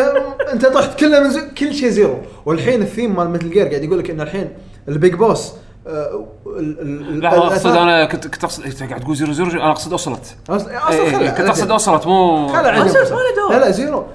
أنت طحت كله من زي... كل شيء زيرو. والحين الثيم مال Metal Gear قاعد يقول لك إن الحين ال Big Boss الأساس- اقصد أنا كنت كنت اقصد انت قاعد تقول زيرو زيرو أنا أقصد أوصلت. أصلا إيه، إيه، كنت أقصد أوصلت مو. ما له دور. لا لا زيرو.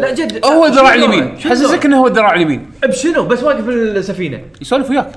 لا جد. هو الذراع؟ اليمين. شنو حسسك؟ انه هو الذراع اليمين. بشنو بس واقف بالسفينه يسولف وياك.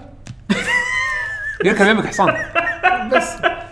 يركب يمك حصان. بس.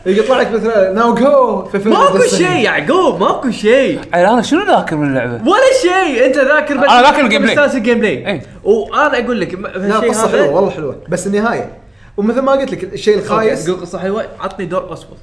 يطلع لك مثلا ناو جو في فيلم ماكو. شيء يعقوب ماكو شيء. أنا شنو ذاكر من اللعبة؟ ولا شيء. أنت ذاكر بس أنا ذاكر الجيم بلاي. الجيم بلاي إيه. وأنا أقول لك لا هالشيء قصة هذا- حلوة والله حلوة. بس النهاية. ومثل ما قلت لك الشيء الخايس قصه حلوة عطني دور اسود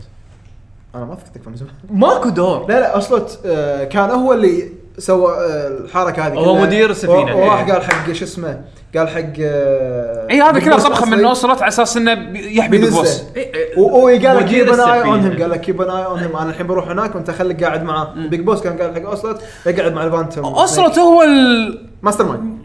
أنا ما فكرتك من زمان ماكو دور لا لا اصلت آه، كان هو اللي سوى آه، الحركة هذه هو. مدير السفينة. و- وراح إيه. قال حق شو اسمه قال حق آه، اي هذا كله طبخة من. اوصلت على أساس إنه يحمي Big. Boss إيه، إيه، وهو قال لك keep an eye on السفينة. قال لك keep an eye on أنا الحين بروح هناك وأنت خليك قاعد مع Big Boss كان قال حق اوسلت يقعد مع ال Phantom Ocelot هو ال... mastermind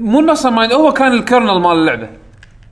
مو ال mastermind هو كان الكيرنل مال اللعبة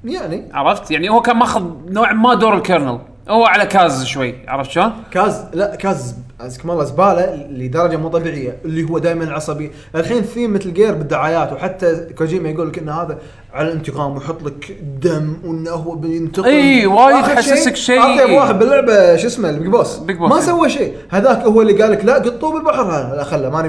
يعني. عرفت؟ يعني هو كان ماخذ نوعا ما دور الكيرنل. هو على Kaz شوي عرفت شلون؟ Kaz لا Kaz عزكم الله زبالة لدرجة مو طبيعية اللي هو دائما عصبي. الحين theme Metal Gear بالدعايات وحتى كوجيما يقول لك إن هذا على الانتقام ويحط لك دم وإنه هو بينتقم. إي، وايد آخر يحسسك شيء. اطيب واحد باللعبة شو اسمه ال Big Boss. Big Boss، ما. سوى شيء. هذاك هو اللي قال لك لا قطوه بالبحر. لا, خله ماني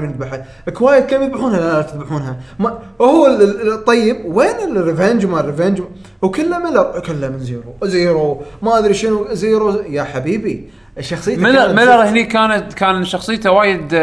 بنذبحها Quiet كم يذبحونها؟ لا لا تذبحونها. ما هو ال- ال- الطيب وين ال revenge؟ ما ال revenge؟ وكله Miller كله من Zero. Zero. ما أدري شنو Zero يا حبيبي. شخصيته Miller كانت Miller. هني كانت كان شخصيته وايد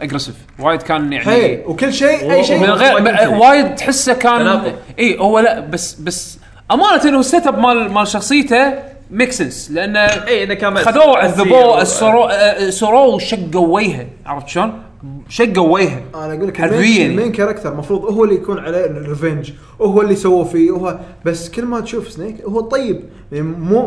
aggressive وايد كان يعني حيل وكل شيء أي شيء من غير وايد تحسه كان. إي هو لا بس بس أمانة إنه ال setup مال مال شخصيته make sense لأنه إي إنه كان خذوه عذبوه أسير. السرو آه، سروه وشقوا وجهه عرفت شلون؟ شقوا وجهه أنا أقول لك حرفياً. ال main. ال main character المفروض هو اللي يكون عليه ال revenge وهو اللي سووه فيه. هو بس كل ما تشوف Snake هو طيب. يعني مو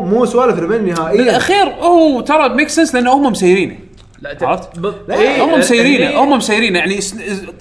مو سوالف revenge نهائيا. بالأخير هو ترى make sense لأنه هم مسيرينه. لا عرفت؟ ب- لا، إيه، هم مسيرينه هم مسيرينه. يعني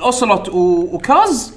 اوسلوت و Kaz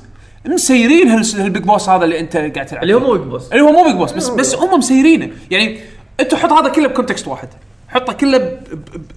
مسيرين هال- هال Big Boss هذا اللي أنت قاعد تلعب اللي هو. مو Big Boss اللي هو مو Big Boss بس بس هم مسيرينه. يعني أنت حط هذا كله ب context واحد. حطه كله ب-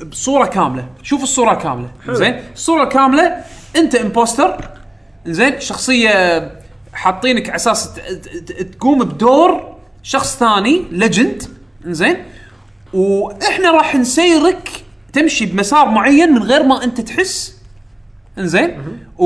ب- بصورة كاملة. شوف الصورة كاملة. زين؟ الصورة كاملة. انت imposter زين؟ شخصية حاطينك على أساس ت- ت- ت- تقوم بدور شخص ثاني legend زين؟ وإحنا راح نسيرك تمشي بمسار معين من غير ما أنت تحس. انزين و...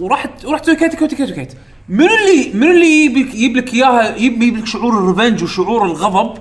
وراح وراح تسوي كيت كيت كيت كيت من اللي من اللي يجيب لك يجيب لك إياها؟ يجيب يجيب لك شعور ال revenge وشعور الغضب؟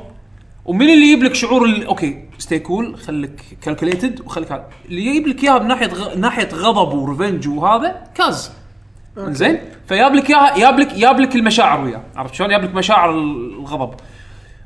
ومن اللي يجيب لك شعور ال... okay stay cool خليك calculated وخليك هذا اللي يجيب لك إياها من ناحيه غ... ناحية غضب و revenge وهذا Kaz. زين فياب لك إياها ياب لك ياب لك المشاعر وياه. عرفت شلون؟ ياب لك مشاعر الغضب.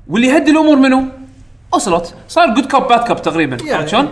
واللي يهدي الأمور منو؟ أوسلوت. صار good cop bad cop تقريبا. يعني. عرفت شلون؟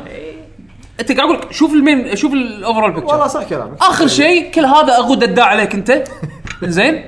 أنت قاعد أقول لك شوف ال main شوف ال overall والله picture صح كلامك. آخر شيء كل هذا أغود اداء عليك أنت. زين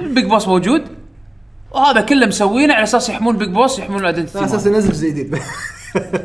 ال Big Boss موجود. وهذا كله مسوينه على أساس يحمون Big Boss يحمون على أساس ينزل جزء جديد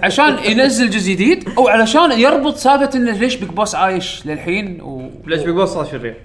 عشان ينزل جزء جديد أو علشان يربط سالفة انه ليش Big Boss عايش للحين و ليش Big Boss صار شرير؟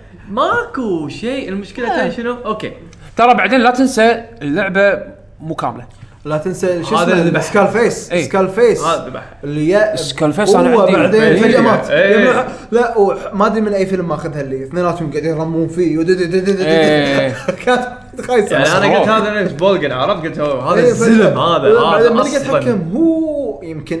ماكو شيء المشكلة إيه. تعرف شنو؟ okay ترى بعدين لا تنسى اللعبة مو كاملة لا تنسى شو هذا اسمه اللي بح- Skull Face إيه. Skull Face هذا ذبح اللي يا Skull Face أنا هو عندي. بعدين إيه. فجأة مات إيه. لا وح- ما أدري من أي فيلم ماخذها اللي اثنيناتهم قاعدين يرمون فيه ودد- دد- دد- دد-. كانت خايسه يعني أنا. قلت هذا نفس Volgin عرفت قلت هو هذا إيه، الزلم. هذا بعدين هذا قاعد أصلا يتحكم هو يمكن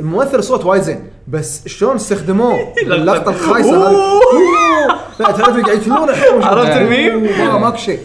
الممثل الصوت وايد زين بس شلون استخدموه اللقطة الخايسة هذه أوه. لا تعرف اللي قاعد يفلون عرفت الميم؟ ما ماكو شيء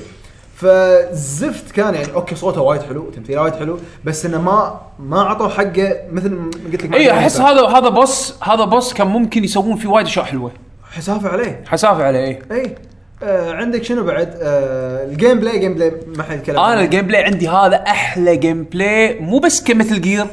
فزفت كان يعني okay صوته وايد حلو تمثيله وايد حلو بس إنه ما ما عطوا حقه مثل ما قلت لك اي أحس هذا هذا boss هذا boss كان ممكن يسوون فيه وايد أشياء حلوة. حسافة عليه. حسافة عليه اي اي آه عندك شنو بعد؟ آه ال gameplay gameplay ما حد يتكلم أنا. ال gameplay عندي هذا أحلى gameplay مو بس ك Metal Gear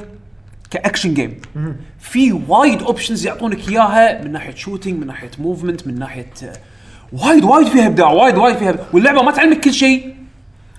ك action game في وايد options يعطونك إياها من ناحية shooting من ناحية movement من ناحية آه، وايد وايد فيها إبداع وايد وايد فيها إبداع. واللعبة ما تعلمك كل شيء.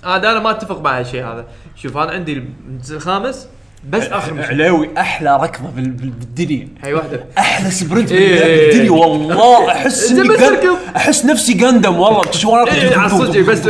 هذا أنا ما أتفق مع هالشيء هذا. شوف أنا عندي الجزء الخامس بس آخر مشهد علاوي أحلى ركضة بال- بال- بالدنيا. هي واحدة. أحلى sprint إيه. بالدنيا والله أحس بس تركض. أحس نفسي Gundam والله. تشوف وأنا إيه، على أركض؟ بس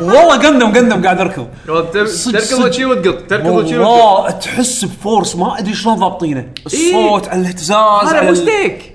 والله Gundam Gundam قاعد أركض. صدق- تركض صدق. وشي وتقط تركض وشي وتقط. والله تحس ب force ما أدري شلون ضابطينه. الصوت على الاهتزاز هذا على مو ال- stealth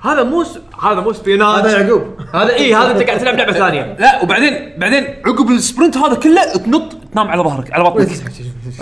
هذا مو س- هذا مو espionage هذا يعقوب هذا اي هذا انت قاعد تلعب لعبة ثانية. لا وبعدين بعدين عقب ال sprint هذا كله تنط تنام على ظهرك على بطنك.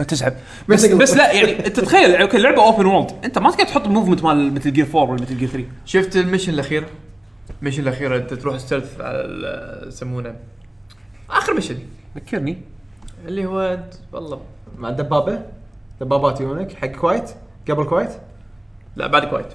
تسحب؟ بس مثل- بس لا يعني انت تخيل okay اللعبة open world انت ما تقدر تحط ال movement مال Metal Gear 4 ولا Metal Gear 3 شفت ال mission الأخيرة؟ ال mission الأخيرة انت تروح stealth على يسمونه. آخر mission. ذكرني. اللي هو والله. مع الدبابه دبابات يونك حق Quiet قبل Quiet لا بعد Quiet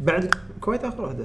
بعد Quiet آخر واحدة.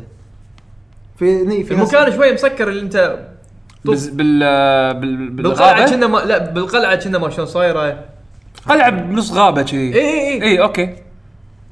في ني في المكان شوي مسكر اللي انت بال بال بال بالقلعة بالغابه كنا ما لا بالقلعة كنا ما شلون صايرة. قلعة بنص غابة كذي إي إي إي. إي okay.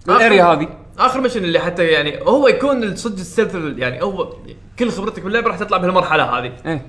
ال area هذه. آخر mission اللي حتى يعني هو يكون صدق ال stealth يعني هو كل خبرتك باللعبة راح تطلع بهالمرحلة هذه. إيه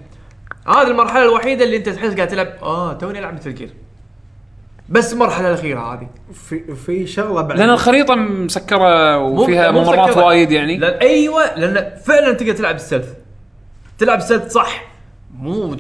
هذه المرحلة الوحيدة اللي أنت تحس قاعد تلعب آه توني العب Metal Gear بس المرحلة الأخيرة هذه. في في شغلة بعد. لأن الخريطة مسكرة وفيها مو ممرات. وايد يعني. لأن أيوه لأن فعلا تقدر تلعب ال stealth تلعب ال stealth صح. مو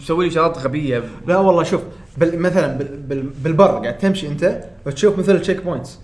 تسوي لي شغلات غبية. لا والله شوف بال مثلا بال بال بالبر قاعد تمشي أنت وتشوف مثل ال checkpoints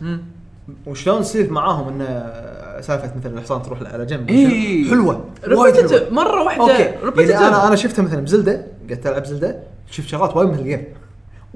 وشلون تصير معاهم؟ إنه سالفة مثلا الحصان تروح على جنب. إيه. حلوة وايد حلوة. مرة واحدة okay. يعني. أنا أنا شفتها مثلا ب Zelda قاعد ألعب Zelda شفت شغلات وايد Metal Gear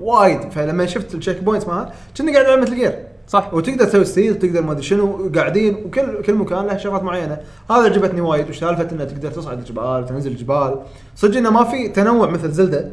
وايد. فلما شفت ال checkpoints مالها كني قاعد ألعب Metal Gear صح. وتقدر تسوي stealth تقدر ما أدري شنو قاعدين وكل كل مكان له شغلات معينة. هذا عجبتني وايد وسالفة إنه تقدر تصعد الجبال تنزل الجبال. صدق إنه ما في تنوع مثل Zelda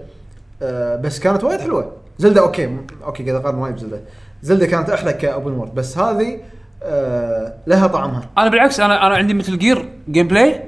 آه بس كانت وايد حلوة. Zelda okay okay قاعد أقارن وايد ب Zelda. Zelda كانت أحلى ك open world بس هذه آه لها طعمها. أنا بالعكس أنا أنا عندي Metal Gear gameplay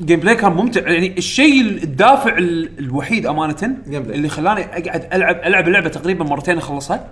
gameplay كان ممتع. يعني الشيء الدافع ال- الوحيد أمانة. اللي خلاني أقعد العب ألعب اللعبة تقريبا مرتين اخلصها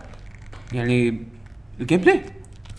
يعني ال gameplay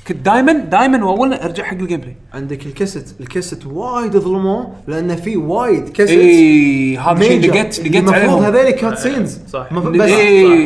كنت دائما دائما وأول أرجع حق ال gameplay عندك ال cassette ال cassette وايد ظلموه لأن في وايد كست إي هذا شيء major. لقيت لقيت المفروض هذول cutscenes صح. مف- بس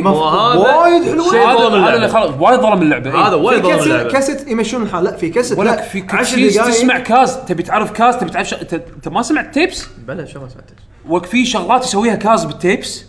وهذا وايد حلوين. هذا اللي. خلاص وايد ظلم اللعبة. هذا وايد ظلم اللعبة. كست يمشون الحال. لا في كست ولك لا. في 10 كاتشيز دقائق تسمع كاز تبي تعرف كاز تبي تعرف ش... انت ما سمعت تيبس بلا شو ما سمعت وك في شغلات يسويها كاز بالتيبس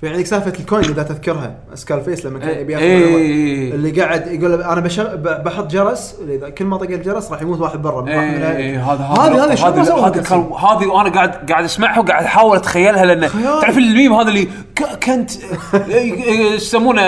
في عندك سالفة الكوين إذا تذكرها سكال فيس لما كان يبي ياخذ إيه. معلومات. اللي قاعد يقول أنا بشغ... بحط جرس إذا كل ما طق الجرس راح يموت واحد برا إيه. إيه هذا هذا كان هذه وأنا قاعد قاعد أسمعها وقاعد أحاول أتخيلها لأن. تعرف الميم هذا اللي ك- كانت إيش يسمونه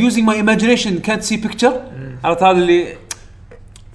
using my imagination كانت see picture عرفت هذا اللي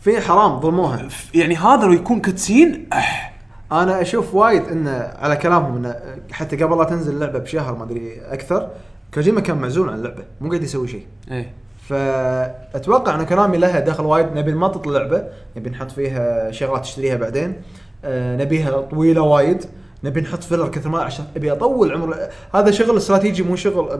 في حرام ظلموها يعني هذا لو يكون cutscene أح أنا أشوف وايد انه على كلامهم انه حتى قبل لا تنزل اللعبة بشهر ما أدري أكثر كوجيما كان معزول عن اللعبة مو قاعد يسوي شيء. إيه. فأتوقع إن Konami لها دخل وايد نبي نمطط اللعبة نبي نحط فيها شغلات تشتريها بعدين آه نبيها طويلة وايد نبي نحط filler كثر ما عشان أبي أطول عمر. هذا شغل استراتيجي مو شغل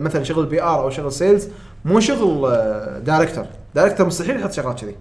مثلا شغل PR أو شغل sales مو شغل آه، director director مستحيل يحط شغلات كذي.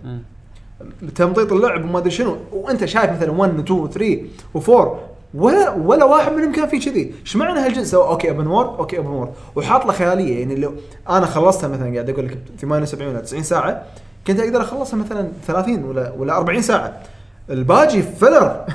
تمطيط اللعب وما أدري شنو. وأنت شايف مثلا 1 و 2 و 3 و 4 ولا ولا واحد منهم كان فيه كذي، إيش معنى هالجزء سوى okay open world okay open world وحاط له خيالية يعني لو أنا خلصتها مثلا قاعد أقول لك 78 ولا 90 ساعة كنت أقدر أخلصها مثلا 30 ولا ولا 40 ساعة. الباجي filler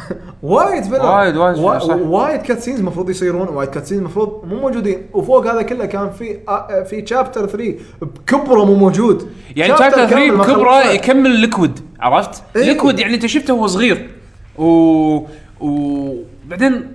وايد filler وايد- وايد filler، صح. وايد cutscenes المفروض يصيرون وايد cutscenes المفروض مو موجودين وفوق هذا كله كان في آه، في chapter 3 بكبره مو موجود يعني Chapter chapter 3 كامل ما بكبره. يكمل Liquid عرفت؟ إيه. Liquid يعني انت شفته وهو صغير و وبعدين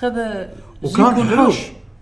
خذ وكان حلو.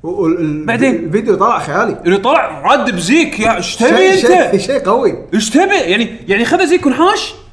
وال- بعدين؟ الفيديو طلع خيالي اللي طلع رد ب Zeke يا إيش تبي شيء انت؟ شيء قوي إيش تبي؟ يعني يعني خذ Zeke ونحاش بع-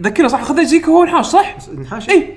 ذكرنا صح؟ خذ Zeke وهو نحاش صح؟ نحاش اي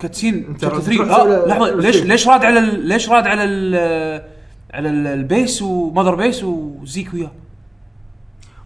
cutscene أنت chapter تروح 3 تسوي آه لحظة ليش. ليش راد على ال- ليش راد على ال على ال- ال base و Mother Base و Zeke وياه؟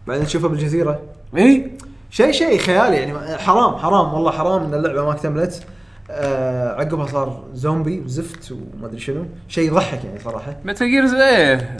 بعدين تشوفه بالجزيرة. اي شيء شيء خيالي يعني حرام حرام والله حرام إن اللعبة ما اكتملت. آه عقبها صار زومبي وزفت وما أدري شنو شيء يضحك يعني صراحة Metal Gears إيه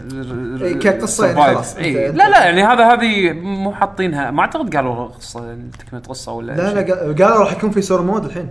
إيه، كقصة يعني. خلاص. إيه. لا لا يعني هذا هذه مو حاطينها ما أعتقد قالوا قصة تكمله قصة ولا لا لا قالوا راح يكون في story mode الحين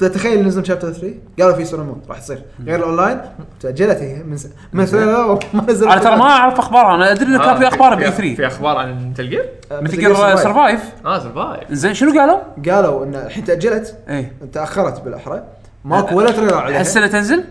تخيل نزل chapter 3 قالوا في story mode راح تصير. غير الاونلاين تأجلت هي من س... مثلا لا ما نزلت. أنا ترى ما أعرف أخبارها أنا أدري إنه كان في أخبار بي في 3 أخبار عن Metal Gear؟ Metal Gear Survive آه Survive زين شنو قالوا؟ قالوا إن الحين تأجلت إيه. تأخرت بالأحرى. ماكو ولا trailer عليها. هالسنة تنزل؟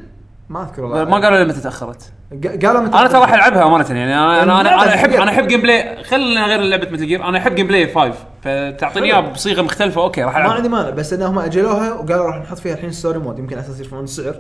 ما أذكر والله. ما قالوا لي متى تأخرت. ق- قالوا متى أنا ترى راح ألعبها امانه يعني أنا أنا احب. أنا أحب gameplay خلينا غير لعبة Metal Gear أنا أحب gameplay 5 فتعطيني اياه بصيغة مختلفة. okay راح ما عندي مانع بس إنهم أجلوها وقالوا راح نحط فيها الحين story mode يمكن على أساس يرفعون السعر.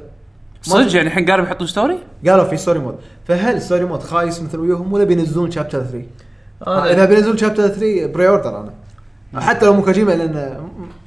صدق؟ يعني الحين قالوا بيحطون story؟ قالوا في story mode فهل ال story mode خايس مثل وياهم ولا بينزلون chapter 3 أنا- إذا بينزلون chapter 3 pre-order أنا حتى لو مو كوجيما لأن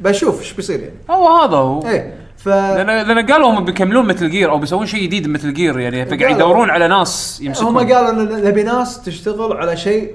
بشوف إيش بيصير يعني. هو هذا هو. إيه ف لأن لأن قالوا هم بيكملون Metal Gear أو بيسوون شيء جديد ب Metal Gear يعني فقاعد قالوا. يدورون على ناس هم يمسكون قالوا إن نبي ناس تشتغل على شيء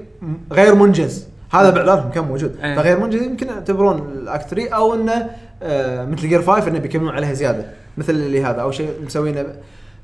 غير منجز. هذا باعلانهم كان موجود. إيه. فغير منجز يمكن يعتبرون ال act 3 أو إنه آه Metal Gear 5 إنه بيكملون عليها زيادة مثل اللي هذا أو شيء مسوينه.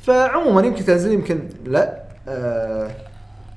فعموما يمكن تنزل يمكن لا. آه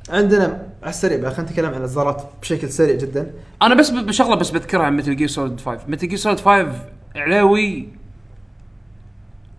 عندنا على السريع بقى خلينا نتكلم عن الاصدارات بشكل سريع جدا. أنا بس بشغلة بس بذكرها عن Metal Gear Solid 5 Metal Gear Solid 5 علاوي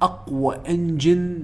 أقوى engine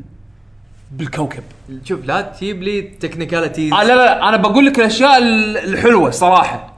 بالكوكب. شوف لا تجيب لي technicalities آه لا لا أنا بقول لك الأشياء ال- الحلوة صراحة.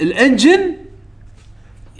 ال engine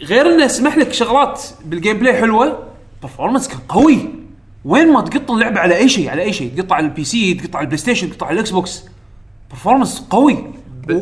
غير إنه يسمح لك شغلات بال gameplay حلوة performance كان قوي. وين ما تقط اللعبة على أي شيء على أي شيء تقطها على ال PC تقطها على ال PlayStation تقطها على ال Xbox performance قوي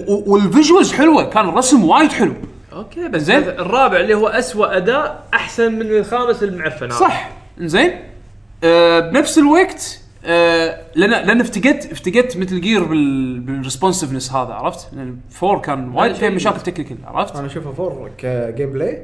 وال visuals حلوة كان الرسم وايد حلو. okay بس زين. الرابع اللي هو أسوأ أداء أحسن من الخامس المعفن. صح. زين آه بنفس الوقت آه لأن لأن افتقدت افتقدت Metal Gear بال بال responsiveness هذا عرفت؟ لأن four كان وايد شيء- مشاكل technical عرفت؟ أنا اشوفه four ك gameplay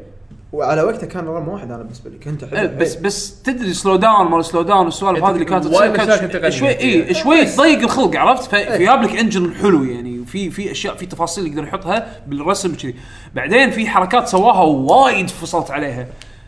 وعلى وقته كان رقم واحد أنا بالنسبة لي كنت احبه إيه، بس بس تدري slow down مال slow down والسوالف هذه اللي كانت تصير مشاكل كانت شوي. اي شوي تضيق الخلق عرفت؟ إيه. فجاب لك engine حلو يعني وفي في اشياء في تفاصيل يقدر يحطها بالرسم كذي بعدين في حركات سواها وايد فصلت عليها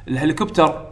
الهليكوبتر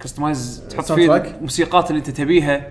customize تحط فيه. الموسيقات اللي أنت تبيها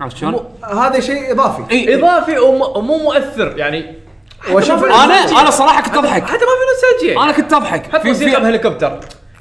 عرفت شلون؟ هذا شيء إضافي. إي إضافي وم- ومو مؤثر يعني واشوف أنا أنا صراحة كنت أضحك. حتى ما في نوستالجيا أنا كنت أضحك. حتى في موسيقى في بهليكوبتر.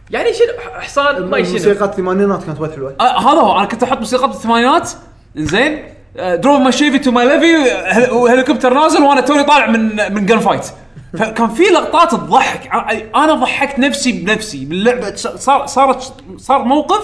يعني شنو؟ حصان ما يشنو. موسيقى الثمانينات كانت وايد حلوة. آه هذا هو. أنا كنت أحط موسيقى الثمانينات. زين drove my Chevy to my levee وهليكوبتر نازل وأنا توني طالع من من gun fight فكان في لقطات تضحك. ع- أنا ضحكت نفسي بنفسي. باللعبه صار صارت صار موقف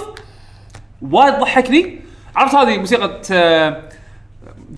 وايد ضحكني. عرفت هذه موسيقى آه،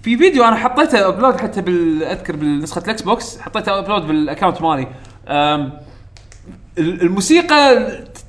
في فيديو أنا حطيته upload حتى بال أذكر بالنسخة ال Xbox حطيته upload بال account مالي. الموسيقى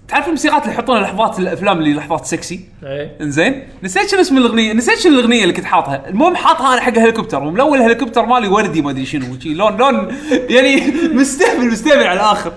تعرف الموسيقات اللي يحطونها لحظات الأفلام اللي لحظات سكسي إيه. إنزين؟ نسيت شنو اسم الأغنية نسيت شنو الأغنية اللي كنت حاطها. المهم حاطها أنا حق هليكوبتر. وملون الهليكوبتر مالي وردي ما أدري شنو لون لون يعني مستهبل مستهبل على الآخر.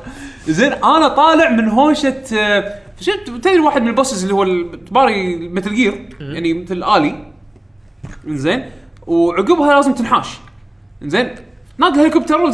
زين أنا طالع من هوشه آه، شفت تدري واحد من ال bosses اللي هو الباري Metal Gear يعني مثل آلي. إنزين. وعقبها لازم تنحاش. إنزين. نادي الهليكوبتر و-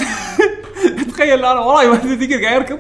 تخيل أنا وراي واحد دقيقه قاعد يركض.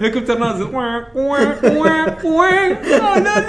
هليكوبتر نازل. لا لا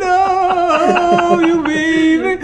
لا yo baby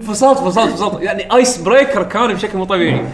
فصلت فصلت فصلت يعني ice breaker كان بشكل مو طبيعي.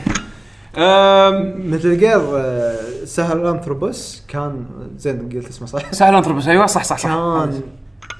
Metal Gear آه، Sahelanthropus كان زين قلت اسمه صح؟ Sahelanthropus أيوه صح صح صح. كان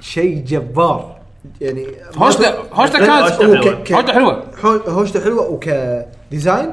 شيء جبار. يعني هوشته هوشته كانت هوشته حلوة. هوشته حلوة. وك design.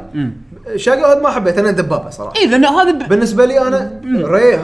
Shagohod ما حبيت أنا دبابة صراحة. اي لأن هذا ب- بالنسبة لي أنا Ray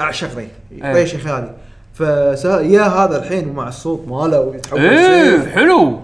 أعشق Ray. Ray شيء خيالي فيا هذا الحين مع الصوت ماله ويتحول إيه حلو.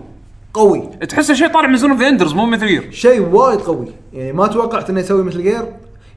قوي. تحسه شيء طالع من Zone of Enders مو Metal Gear شيء وايد قوي. يعني ما توقعت إنه يسوي Metal Gear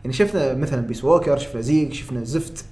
يعني شفنا مثلا Peace Walker شفنا ZEKE شفنا زفت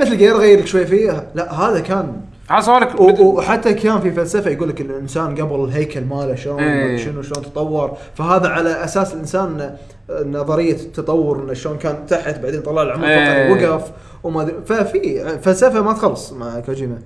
Metal Gear غير شوي فيه لا هذا كان هذا سؤالك وحتى كان في فلسفة يقول لك الإنسان قبل الهيكل ماله شلون إيه. شنو شلون تطور. فهذا على أساس الإنسان نظرية التطور إنه شلون كان تحت بعدين طلع العمود إيه. وقف وما ففي فلسفة ما تخلص مع كوجيما.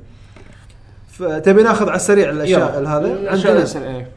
فتبي ناخذ على السريع الأشياء. هذا عندنا الأسئلة، إيه.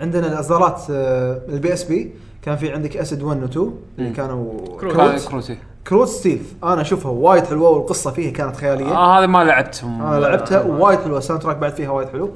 عندنا الاصدارات آه، ال PSP. كان في عندك Acid 1 و 2 اللي. كانوا كروت. كروت. كروت stealth أنا أشوفها وايد حلوة والقصة فيها كانت خيالية. آه هذا ما لعبتهم. أنا لعبتها وايد حلوة. ال soundtrack بعد فيها وايد حلو.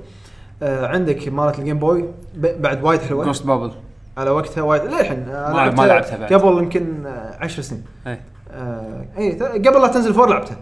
آه عندك مالت ال Game Boy بعد وايد حلوة. Ghost Babel على وقتها وايد. للحين آه، ما- لعبتها بعد. قبل يمكن آه، عشر سنين. إيه. آه اي قبل لا تنزل Four لعبتها.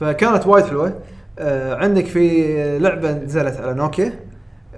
فكانت وايد حلوة. آه عندك في لعبة نزلت على نوكيا.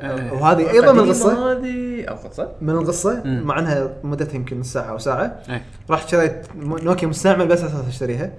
آه إيه. وهذه أيضا من القصة. هذه صح؟ من القصة. مع إنها مدتها يمكن نص ساعة أو ساعة. إيه. رحت شريت نوكيا مستعمل بس أساس أشتريها.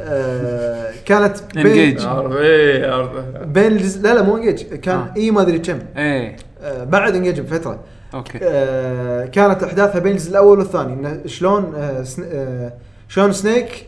آه كانت إيه عارف. بين الجزء لا لا مو N-Gage كان آه. إي ما أدري كم. إيه. آه بعد N-Gage بفترة. okay. آه كانت أحداثها بين الجزء الأول والثاني. انه شلون آه سن آه شلون Snake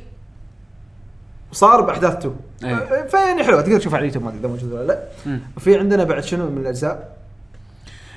صار باحداث 2 إيه. آه فيعني حلوة تقدر تشوفها على اليوتيوب ما أدري إذا موجود ولا لا. وفي عندنا بعد شنو من الأجزاء؟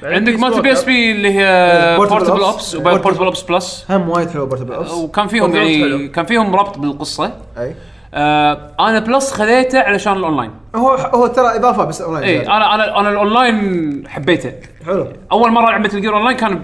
عندك مالتي PSP اللي هي Portable. Ops Portable Ops Plus هم وايد حلوة Portable Ops وكان فيهم يعني حلو. كان فيهم ربط بالقصة. أي. آه أنا Plus خذيته علشان الأونلاين. هو هو ترى إضافة بس أونلاين. اي. أنا أنا أنا الأونلاين حبيته. حلو. أول مرة لعبت ال Gear online كان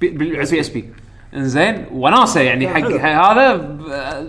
بال PSP إنزين وناسة يعني حق هذا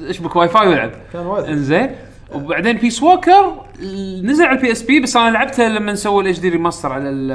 اشبك واي فاي والعب كان وايد. حلو. إنزين وبعدين Peace Walker نزل على ال PSP بس أنا لعبته لما سووا ال HD remaster على ال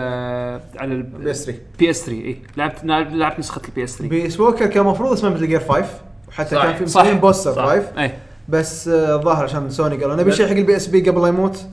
على PS 3 ال PS 3 إي. لعبت لعبت نسخة ال PS 3 Peace Walker كان المفروض اسمه Metal Gear 5 وحتى صح. كان في صح. مسويين poster صح. 5 إي. بس آه، الظاهر عشان سوني قالوا نبي شيء حق ال PSP قبل لا يموت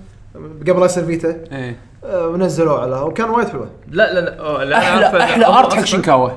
قبل لا يصير Vita إي. آه، ونزلوه على وكان وايد حلوة لا لا لا لا أحلى أحلى art حق شينكاوا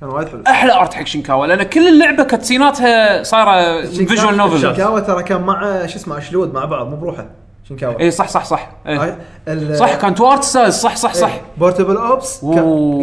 كان وايد حلو. أحلى art حق شينكاوا لأن كل اللعبة cutscene اتها صايرة visual novel شينكاوا ترى كان مع شو اسمه Ashley Wood مع بعض مو بروحه شينكاوا. اي صح صح صح. ال- صح كان two art style صح صح صح. Portable Ops.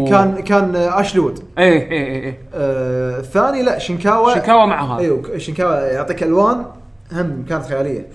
كان كان آه، Ashley Wood. اي اي اي اي آه، الثاني لا شينكاوا شينكاوا مع هذا. أيوه شينكاوا يعطيك ألوان هم كانت خيالية.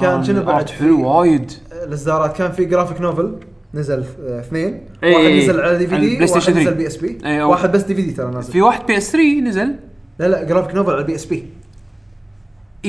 كان شنو بعد؟ حلو وايد. الإصدارات كان في graphic novel نزل اثنين. إي واحد إي. نزل على DVD واحد نزل 3. PSP. أو- واحد بس DVD ترى نازل. في واحد PS 3 نزل؟ لا لا graphic novel على ال PSP.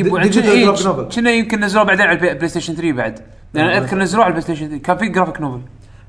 كنا- إيه،. كنا يمكن نزلوه بعدين على ال Play PlayStation 3 بعد لأن. أذكر نزلوه على ال PlayStation 3 كان في graphic novel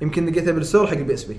يمكن لقيته بال store حق ال PSP.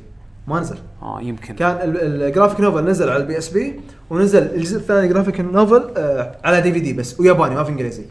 ما نزل. آه يمكن. كان ال- ال graphic novel نزل على ال PSP ونزل الجزء الثاني graphic novel آه على DVD بس وياباني ما في إنجليزي.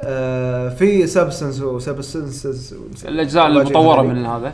آه في Substance و Subsistence الأجزاء المطورة من هذا.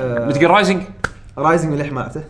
مثل Rising Rising اللي ما لعبته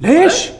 ليش؟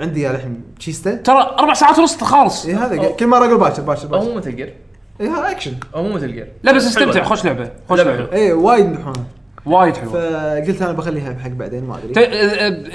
عندي يا الحين تشيستا ترى أربع ساعات ونص خالص. اي هذا كل مرة أقول باكر باكر هو باكر. مو Metal Gear اي هذا اكشن هو مو Metal Gear لا بس استمتع. خوش لعبة خوش لعبة لعبة. اي وايد يمدحونها وايد حلوة. فقلت أنا بخليها حق بعدين ما ت- ادري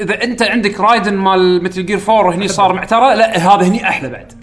إذا أنت عندك رايدن مال Metal Gear 4 هني صار معترى لا هذا هني أحلى بعد.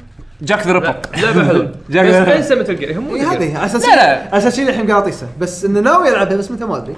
Jack the Ripper لعبة حلوة. Jack بس انسى Metal Gear هم هذه على أساس لا، لا. على أساس شي الحين قراطيسة. بس انه ناوي ألعبها بس متى ما أدري.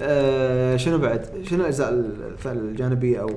آه شنو بعد؟ شنو الأجزاء ال- الجانبية أو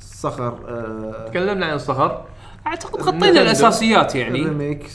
الصخر آه تكلمنا عن الصخر. أعتقد غطينا الأساسيات يعني. ال remake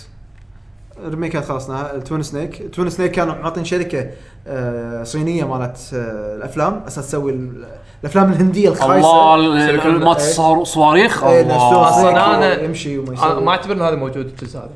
ال remake ات خلصناها ال Twin Snake ال Twin Snake كانوا معطين شركه آه صينيه مالت آه الافلام أساس تسوي ال- الافلام الهنديه الخايسه الله مالت إيه. الصوار- صواريخ إيه، إنه ستون الله يمشي ما اعتبر ان هذا موجود الجزء هذا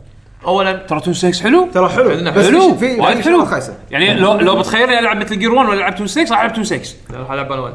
اولا ترى تون 6 حلو ترى حلو عندنا بس حلو في وايد حلو خايسه يعني لو لو بتخيرني العب مثل جير 1 ولا العب تون 6 راح العب تون 6 راح العب الوان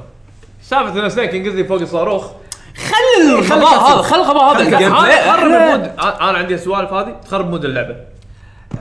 سالفه ان سنيك ينقز لي فوق الصاروخ خل الغباء هذا خل الغباء هذا. المود أنا عندي سوالف هذه تخرب مود اللعبه آه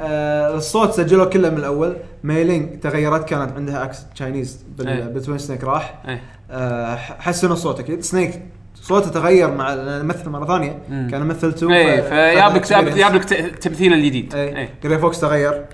الصوت سجلوه كله من الأول. Mei Ling تغيرت كانت عندها accent Chinese إيه. بال Twin Snake راح. إيه. آه حسنوا الصوت أكيد Snake صوته تغير مع مثل مرة ثانية. مم. كان مثل 2 إيه فيابلك يابلك ت- تمثيل الجديد. اي إيه. Gray Fox تغير.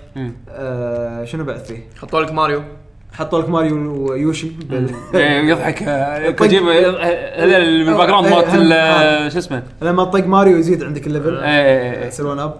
آه شنو بعد فيه؟ حطوا لك ماريو. حطوا لك Mario و Yoshi. بال... إيه، يضحك. آه، كوجيما آه، هذا اللي بال background إيه، مالت. شو اسمه؟ لما تطق ماريو يزيد عندك ال level. إيه، إيه، إيه. up.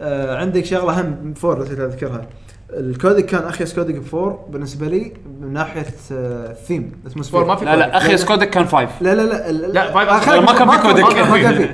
آه عندك شغلة هم four نسيت اذكرها ال codec كان اخيس codec ب four بالنسبة لي من ناحية آه ثيم four ما في لا لا أخيس codec كان five لا لا لا لا، five آه، ما كان في codec. ما كان- في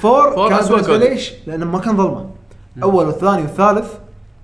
four four كان بالنسبة codec. ليش؟ لأنه ما كان ظلمة. أول والثاني والثالث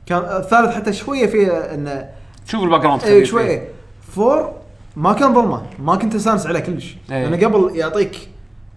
كان آه، الثالث حتى شوية فيه انه شوف ال background اي. شوية. four ما كان ظلمة. ما كنت أستانس عليه كلش. إيه. لأنه قبل يعطيك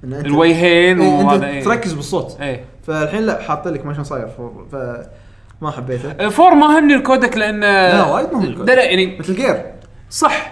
الوجهين إيه، وهذا انت إيه. تركز بالصوت. إيه. فالحين لا حاط لك ما شلون صاير four فما حبيته. آه، four ما همني ال codec لأن لا، وايد مهم الكودك. لا يعني Metal Gear صح.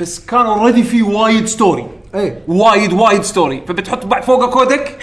بس كان already في وايد story اي وايد وايد story فبتحط بعد فوقه codec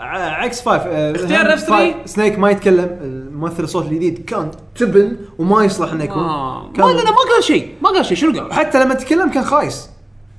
عكس five آه، اختيار نفس. Snake ما يتكلم الممثل الصوت الجديد كان تبن وما يصلح إنه يكون. آه. ما كان لا لا ما قال شيء ما قال شيء. شنو قال؟ حتى لما تكلم كان خايس.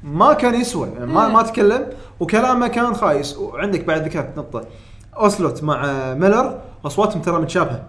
ما كان يسوى يعني ما ما تكلم وكلامه كان خايس. وعندك بعد ذكرت نقطة. أوسلوت مع Miller أصواتهم ترى متشابهة.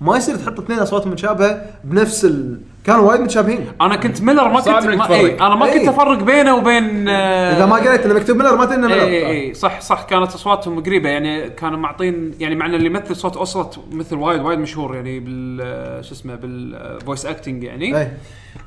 ما يصير تحط اثنين أصواتهم متشابهة بنفس ال... كانوا وايد متشابهين. أنا كنت Miller ما كنت ما. إيه أنا ما كنت إيه. أفرق بينه وبين آه، إذا ما قريت انه مكتوب Miller ما تدري إنه Miller. اي اي صح صح كانت أصواتهم قريبة. يعني كانوا معطين يعني مع إن اللي يمثل صوت أوسلوت مثل وايد وايد مشهور يعني بال آه، شو اسمه بال voice acting يعني. اي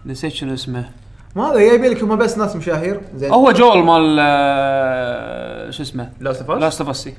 نسيت شنو اسمه. ما هذا يبي لك هم بس ناس مشاهير. زين. هو جول مال آه، شو اسمه؟ Last of Us Last of Us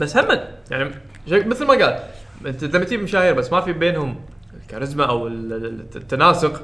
بس هم يعني مثل ما قال انت لما تجيب مشاهير بس ما في بينهم الكاريزما أو ال- ال- التناسق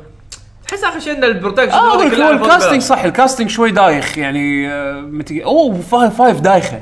تحس آخر شيء إن ال production آه هو ال casting. صح ال casting شوي دايخ يعني آه، متى أوه five five دايخة.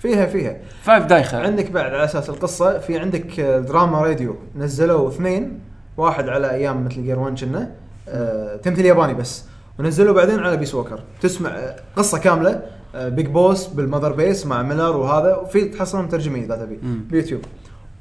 فيها فيها. five دايخة. عندك بعد على أساس القصة في عندك آه، دراما راديو نزلوا اثنين واحد على أيام Metal Gear 1 كنا آه تمثيل ياباني بس ونزلوا بعدين على Peace Walker تسمع قصة كاملة. Big Boss بال Mother Base مع Miller وهذا وفي تحصلهم مترجمين إذا تبي بيوتيوب.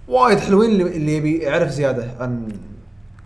وايد حلوين اللي, اللي يبي يعرف زيادة عن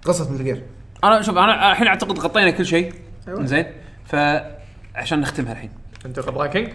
قصة Metal Gear أنا شوف أنا الحين أعتقد غطينا كل شيء. أيوة. زين فعشان نختمها الحين. أنت ranking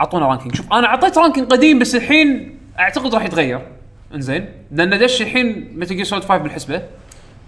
أعطونا ranking شوف أنا أعطيت ranking قديم بس الحين أعتقد راح يتغير. إنزين. لأن دش الحين متل جير سولد 5 بالحسبة.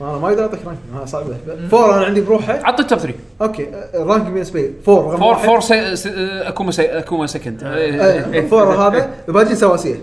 أنا ما أقدر أعطيك رانكينج ها صعبه فور أنا عندي بروحه عطيت توب 3 أوكي آه، الرانكينج بالنسبة لي فور فور. فور سي سي اكوما سي اكوما سكند آه، فور هذا الباقيين سواسيه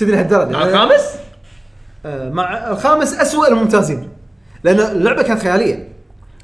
كذي لهالدرجه على الخامس؟ آه، مع الخامس اسوء الممتازين. لأن اللعبة كانت خيالية.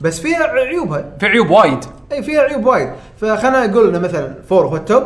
بس فيها عيوبها. في عيوب وايد. إي فيها عيوب وايد. فخلنا نقول إنه مثلا فور هو التوب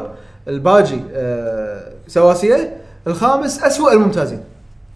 الباجي آه سواسية. الخامس اسوء الممتازين.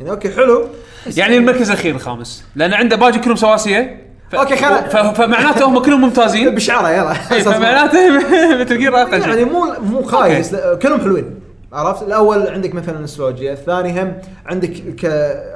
يعني okay حلو. يعني المركز الأخير الخامس. لأن عنده باجي كلهم سواسية. ف... okay، خلا- ف... فمعناته هم كلهم ممتازين. بشعرة يلا. إيه، فمعناته Metal Gear أقل يعني مو مو خايس كلهم حلوين. عرفت؟ الأول عندك مثلا نوستالجيا الثاني هم عندك ك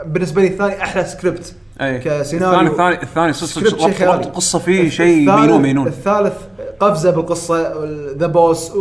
بالنسبة لي الثاني أحلى سكريبت أي. كسيناريو. الثاني الثاني الثاني صدق القصة فيه شيء مينون مينون. الثالث قفزة بالقصة The Boss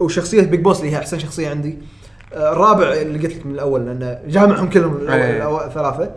وشخصية Big Boss اللي هي أحسن شخصية عندي. الرابع اللي قلت لك من الأول لأنه جامعهم كلهم الأول- أي. الأول- الثلاثة.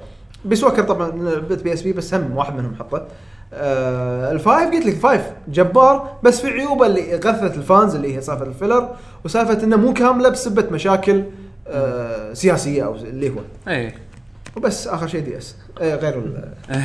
Peace Walker طبعا لعبه PSP بس هم واحد منهم حطه. آه ال five قلت لك five جبار بس في عيوبه اللي غثت ال fans اللي هي سالفة ال filler وسالفة إنه مو كاملة بسبة مشاكل آه سياسية أو اللي هو. اي وبس آخر شيء DS. آه غير ال-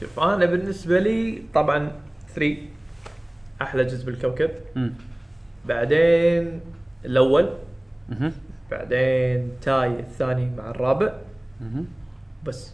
شوف أنا بالنسبة لي طبعا 3 أحلى جزء بالكوكب. بعدين الأول. بعدين تاي الثاني مع الرابع. بس.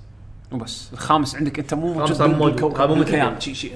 وبس. الخامس عندك أنت مو الخامس موجود مو موجود. مو بالكيان. مثل شي شي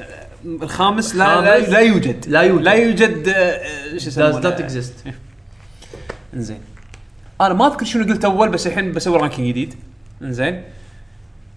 الخامس لا لا, لا يوجد. لا يوجد. لا يوجد آه، آه، شو does يسمونه not exist. إنزين. أنا ما أذكر شنو قلت أول بس الحين بسوي ranking جديد. إنزين.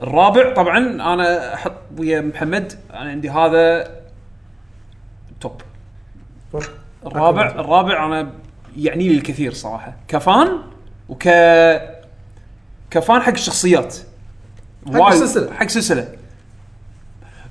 الرابع طبعا أنا أحط ويا محمد أنا عندي هذا top الرابع الرابع أنا يعني لي الكثير صراحة. ك fan وك ك fan حق الشخصيات. حق وايد- السلسلة. حق سلسله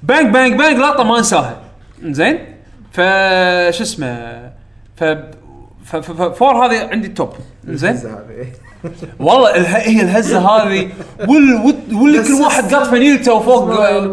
bang bang bang لقطة ما انساها. زين؟ فش اسمه؟ ف ف- ف- ف- four هذه عندي ال top. زين. والله اله... هي الهزة هذه. وال وال- واللي كل واحد قاط فانيلته وفوق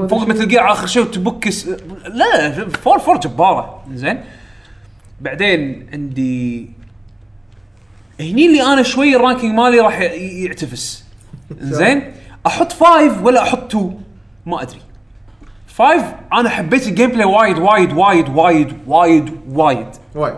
فوق Metal Gear آخر شيء وتبكس. لا four four جبارة. زين؟ بعدين عندي هني اللي أنا شوي ال ranking مالي راح يعتفس. زين؟ أحط five ولا أحط two ما أدري. five أنا حبيت ال gameplay وايد وايد وايد وايد وايد وايد. وايد.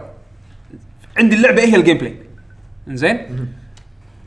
عندي اللعبة هي ال gameplay زين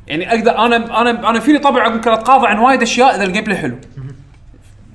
يعني أقدر أنا أنا أنا فيني طبع ممكن أتقاضى عن وايد أشياء إذا ال gameplay حلو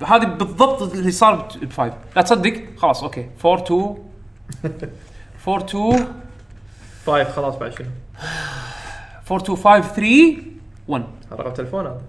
هذه بالضبط اللي صار ب five لا تصدق؟ خلاص أوكي. 4 2 4 2 five خلاص بعد شنو؟ 4 2 5 3 1 رقم تلفون هذا.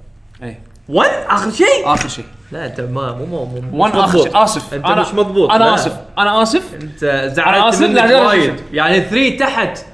إيه. 1 آخر شيء؟ آخر شيء. لا أنت ما مو مو مو 1 مش آخر. شيء. آسف. أنت أنا مش مضبوط. أنا لا. آسف. أنا آسف. أنت أنا زعلت آسف، منك لا، لا، لا، وايد. يعني 3 تحت.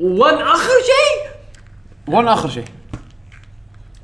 1 آخر شيء؟ 1 آخر شيء.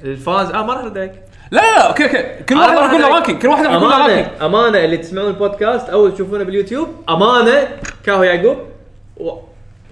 الفاز آه ما راح ارد عليك لا لا لا أوكي أوكي. كل واحد راح يقول له ranking كل واحد راح يقول له ranking أمانة امانه اللي تسمعون البودكاست أو تشوفونه باليوتيوب أمانة. كاهو يعقوب. و-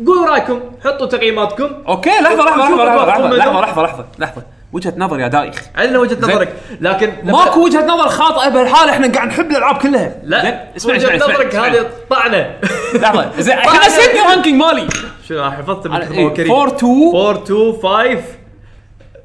قولوا رأيكم حطوا تقييماتكم. أوكي لحظة لحظة لحظة لحظة لحظة. لحظة لحظة لحظة. وجهة نظر يا دايخ. عندنا وجهة نظرك لكن ماكو وجهة نظر خاطئة بهالحاله إحنا قاعد نحب الألعاب كلها. لا اسمع وجهة نظرك هذه طعنة. لحظة. زين الحين نسيت ال ranking مالي. شنو حفظت أنا- من إيه، كريم 4 2 4 2 5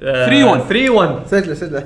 3 1. 3 1 سجله سجله.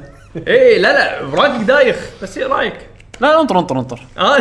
اي لا لا rank دايخ بس إيه رأيك؟ لا لا انطر انطر انطر. آه.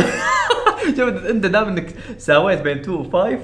شوف أنت دام إنك ساويت بين 2 و 5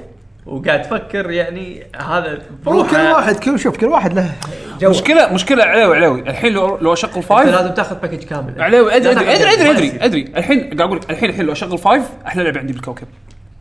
وقاعد تفكر يعني هذا هو بروحه- كل واحد كل شوف كل واحد له جو. مشكلة مشكلة علاوي علاوي الحين لو لو أشغل أنت five لازم تاخذ package كامل. علاوي أدري لا أدري أدري أدري ادري. أدري. الحين قاعد أقول لك الحين الحين لو أشغل five أحلى لعبة عندي بالكوكب.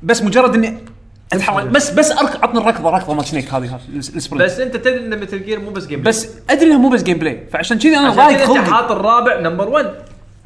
بس مجرد إني اتحرك بس بس أرك- عطني الركضة ركضة مال Snake هذه ال sprint بس أنت تدري ان Metal Gear مو بس gameplay. بس أدري إنها مو بس جيم بلاي فعشان كذي أنا ضايق أنت خلقي. حاط الرابع number 1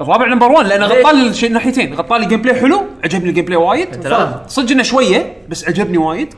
الرابع number 1 لأنه؟ غطى لي الشيء الناحيتين غطى لي gameplay حلو عجبني ال gameplay وايد صدق إنه شوية بس عجبني وايد.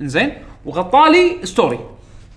إنزين. وغطى لي story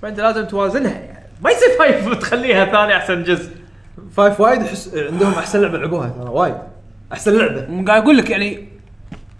فانت لازم توازنها يعني. ما يصير five تخليها ثاني أحسن جزء. five وايد يحس عندهم أحسن لعبة لعبوها ترى وايد. أحسن لعبة. قاعد أقول لك يعني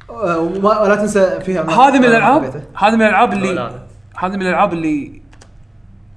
آه، وما ولا تنسى فيها هذه من الالعاب. هذه من الألعاب لا، اللي. هذه من الألعاب اللي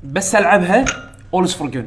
بس ألعبها all's forgiven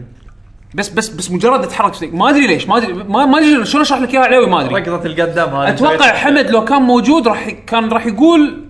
بس بس بس مجرد اتحرك ما أدري ليش ما أدري ما ما أدري شلون أشرح لك إياها علاوي ما أدري. ركضه القدام هذه. أتوقع حمد لو كان موجود راح كان راح يقول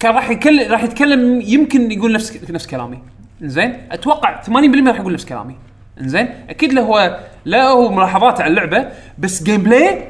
كان راح يكلم راح يتكلم يمكن يقول نفس نفس كلامي. زين أتوقع 80% راح يقول نفس كلامي. زين أكيد له هو لا هو ملاحظاته على اللعبة بس gameplay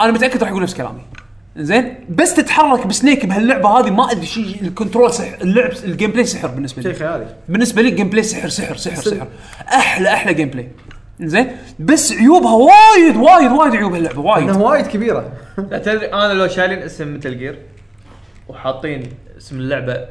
أنا متأكد راح يقول نفس كلامي. زين؟ بس تتحرك ب Snake بهاللعبة هذه ما أدري شيء ال control سحر اللعب ال gameplay سحر بالنسبة شيء لي خيالي بالنسبة لي ال gameplay سحر سحر سحر. سحر. أحلى أحلى gameplay زين؟ بس عيوبها وايد وايد وايد عيوب هاللعبة وايد. إنها وايد كبيرة. لا تدري أنا لو شايلين اسم Metal Gear وحاطين اسم اللعبة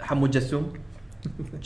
حمود جسوم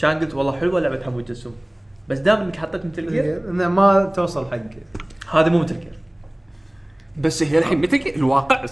كان قلت والله حلوة لعبة حمود جسوم. بس دام إنك حطيت Metal Gear ما توصل حق هذه مو Metal Gear بس هي الحين Metal Gea- الواقع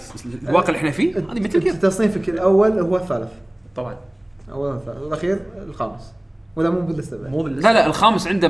الواقع اللي إحنا فيه هذه Metal Gear. أنت تصنيفك الأول هو الثالث. طبعا. أول والثالث الأخير الخامس. ولا مو باللستة بعد؟ مو باللستة. لا لا الخامس عنده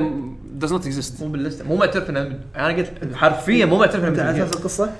does not exist. مو باللستة. مو معترف إنه أنا قلت حرفيا مو معترف إنه على Gear أساس القصة؟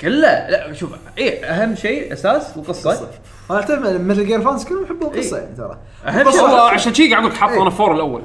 كله. لا شوف إيه أهم شيء أساس القصة. أنا أعترف Metal Gear fans كلهم يحبون القصة إيه. يعني ترى. أهم شيء. عشان شي قاعد أقول لك حاط إيه. أنا four الأول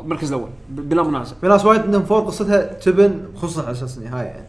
المركز الأول بلا منازع. في ناس وايد عندهم four قصتها تبن خصوصا على أساس النهاية يعني.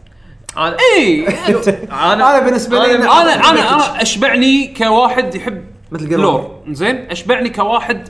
أنا اي أنا أنا بالنسبة لي أنا أنا أنا أشبعني كواحد يحب مثل lore. زين؟ أشبعني كواحد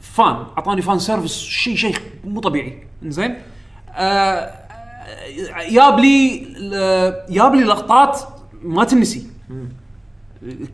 fan. أعطاني fan service. شيء شيء مو طبيعي. زين؟ آه جاب لي آه، جاب لي لقطات ما تنسي.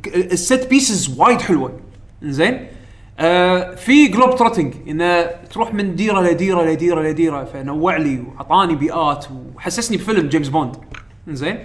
ال set pieces وايد حلوة. زين؟ آه في globe trotting انه تروح من ديرة لديرة لديرة لديرة فنوع لي وأعطاني بيئات وحسسني بفيلم جيمس بوند. زين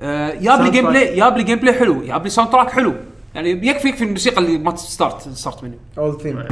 آه جاب لي game. play جاب لي gameplay حلو جاب لي soundtrack حلو. يعني يكفي يكفي الموسيقى اللي ما start start منه اول ثيم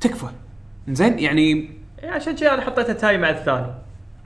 تكفى. زين يعني إيه، عشان كذا أنا حطيتها tie مع الثاني.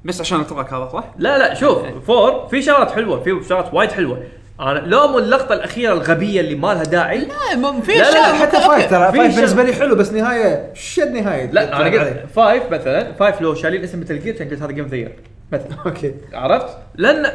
بس عشان ال track هذا صح؟ لا لا شوف four في شغلات حلوة في شغلات وايد حلوة. أنا لو مو اللقطة الأخيرة الغبية اللي ما لها داعي. لا ما في لا، لا، حتى five ترى five بالنسبة لي حلو بس نهاية شد نهاية. لا أنا قلت. five مثلا five لو شايلين اسم Metal Gear كان قلت هذا game ذا مثلا. أوكي. عرفت؟ لأن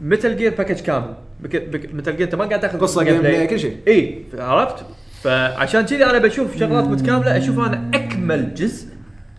Metal Gear package كامل. Metal Gear أنت ما قاعد تاخذ قصة، gameplay، كل شيء. إي عرفت؟ فعشان كذي أنا بشوف شغلات متكاملة أشوف أنا أكمل جزء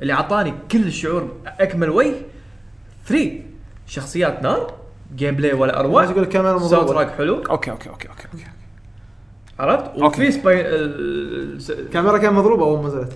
اللي أعطاني كل الشعور أكمل وجه. 3 شخصيات نار. gameplay ولا اروع الناس يقول الكاميرا soundtrack حلو. okay okay okay okay, okay. عرفت. وفي سباي الكاميرا كان مضروبة أول ما نزلت.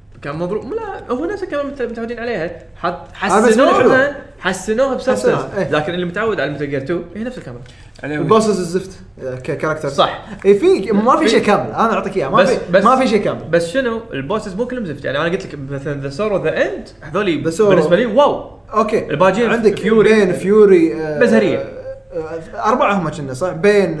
كان مضروب لا هو نفس الكلام مت- متعودين عليها. حط حسنوها. حسنوها حسنوها، إيه. لكن اللي متعود على Metal Gear 2 هي نفس الكاميرا. ال bosses الزفت آه، ك character صح. اي في ما في شيء كامل. أنا أعطيك إياه. ما بس- في بس- ما في شيء كامل. بس شنو؟ ال bosses مو كلهم زفت. يعني أنا قلت لك مثلا The Sorrow The End Sorrow. بالنسبة لي wow. Okay. ال Pain عندك Fury. Pain Fury آه، بزهرية. آه، أربعة هم كنا صح؟ Pain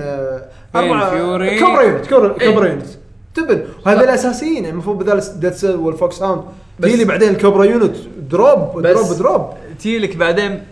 آه، أربعة Fury. Cobra Unit Cobra إيه. Unit. تبن. وهذول الأساسيين المفروض بدال Dead Cell وال Foxhound تجي لي بعدين ال Cobra Unit. drop drop drop. تجي لك بعدين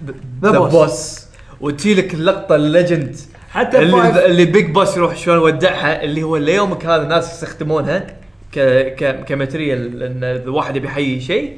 The Boss وتجي لك اللقطة ال legend حتى اللي اللي Big Boss يروح شلون ودعها اللي هو ليومك هذا الناس يستخدمونها ك ك ك material إن الواحد يبي يحيي شيء.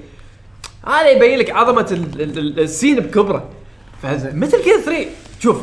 هذا يبين لك عظمة ال- ال- ال- ال scene بكبره. مثل كذا 3 شوف.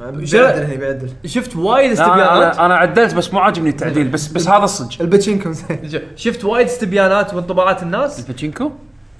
بيعدل هني بيعدل شفت وايد لا، استبيانات؟ أنا أنا عدلت بس مو عاجبني التعديل بس بس هذا الصج الباتشينكو زين. شفت وايد استبيانات وانطباعات الناس؟ الباتشينكو؟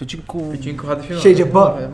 باتشينكو باتشينكو هذا شنو؟ شيء جبار.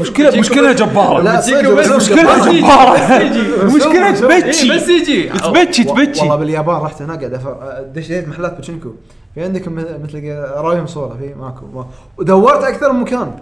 مشكله مشكلة جبارة. لا صدق بس بس مشكلة جبار. جبارة. مشكلة شوف- إيه تبكي بس يجي. تبكي والله تبكي باليابان رحت هناك قاعد أفر- دشيت محلات باتشينكو. في عندك مثل اراويهم صورة في ماكو ما. ودورت أكثر من مكان.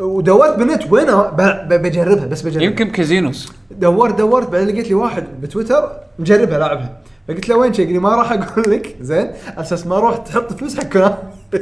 ودورت بالنت ب- بجربها بس بجربها. يمكن casinos. دورت دورت بعدين لقيت لي واحد بتويتر مجربها لاعبها فقلت له وين شيء؟ لي ما راح أقول لك. زين. على أساس ما أروح تحط فلوس حق كونامي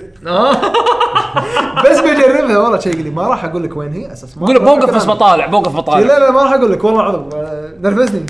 بس بجربها والله شيء لي ما راح أقول لك وين هي أساس ما قول بوقف بس. بطالع بوقف بطالع لا لا ما راح أقول لك والله العظيم. آه، نرفزني.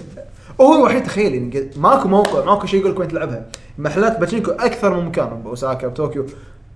هو الوحيد تخيل يعني ماكو موقع ماكو شيء يقول لك وين تلعبها. محلات باتشينكو أكثر من مكان باوساكا بطوكيو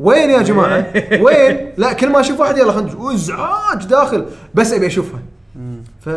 وين يا جماعة؟ وين؟ لا كل ما أشوف واحد يلا خلينا نشوف. وازعاج داخل. بس أبي أشوفها. ف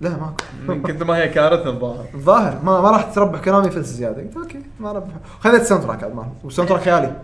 لا ماكو. من كثر ما هي كارثة الظاهر الظاهر ما ما راح تربح كلامي فلس زيادة. قلت okay ما ربح. خذيت ال soundtrack عاد مال وال soundtrack خيالي.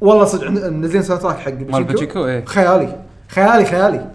والله صدق منزلين soundtrack حق مال باتشينكو إيه. خيالي. خيالي خيالي.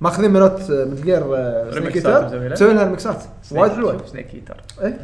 ماخذين منوت Metal Gear Snake. مسوي لها ريمكسات وايد حلوة. Snake Eater. إيه.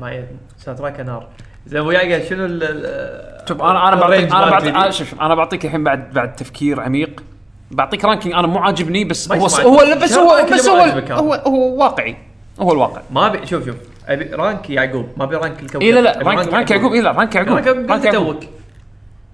ما soundtrack نار. زين ابو يعقوب شنو ال- شوف أنا أنا بعطيك أنا بعطيك 3D؟ أنا- شوف أنا بعطيك الحين بعد بعد تفكير عميق. بعطيك ranking أنا مو عاجبني بس ما هو هو. بس هو بس هو ما؟ هو هو واقعي. هو الواقع. ما ابي شوف شوف. أبي rank يعقوب ما أبي rank الكوكب. اي لا لا rank rank يعقوب. اي لا rank يعقوب. rank يعقوب.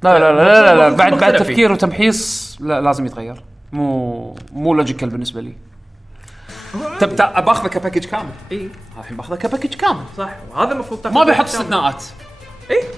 لا لا لا لا لا, بعد بعد. تفكير وتمحيص لا لازم يتغير. مو مو logical بالنسبة لي. تع- باخذه ك package كامل. إي. الحين باخذه ك package كامل. صح. وهذا المفروض تاخذ ما بيحط. استثناءات.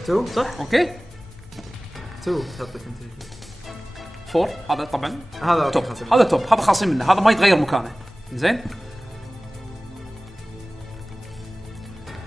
two. صح. okay. two. تحطك انت four. هذا طبعا. هذا top. خلاص. هذا top. هذا خاصين منه. هذا ما يتغير مكانه. زين.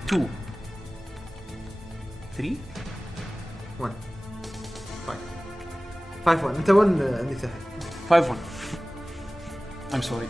2 3 1 5 1 انت 1 عندك تحت. 5 1 I'm sorry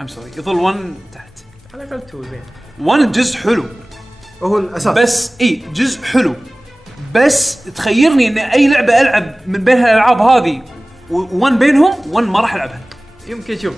I'm sorry يظل 1 تحت. على الأقل two زين. 1 جزء حلو. هو الأساس. بس إي جزء حلو. بس تخيرني ان أي لعبة ألعب من بين هالألعاب هذه و1 بينهم 1 ما راح ألعبها. يمكن شوف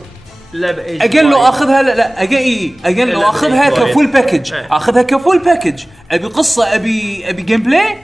اللعبة أجل لو أخذها لا لا أجل إي أجل لو لا، أخذها ك full package إيه. أخذها ك full package أبي قصة أبي أبي gameplay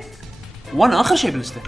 وأنا آخر شيء باللسته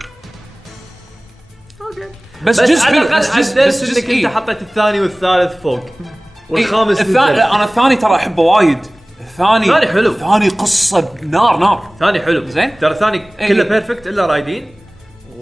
okay. بس, بس جزء على الأقل عدلت إنك إيه. أنت حطيت الثاني والثالث فوق. إيه، والخامس الثاني أنا الثاني ترى أحبه وايد الثاني الثاني حلو. الثاني قصة نار نار ثاني حلو زين. ترى الثاني إيه. كله perfect إلا Raiden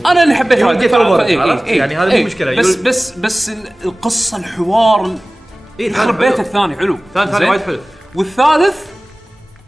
أنا اللي حبيت هذا إيه،؟ إيه، يعني هذه مو إيه. مشكلة. بس بس بس ال- القصة الحوار إيه، يخرب الثاني حلو. الثاني؟ وايد حلو. والثالث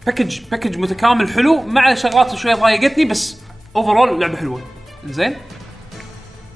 package package متكامل حلو مع شغلات شوية ضايقتني بس overall لعبة حلوة زين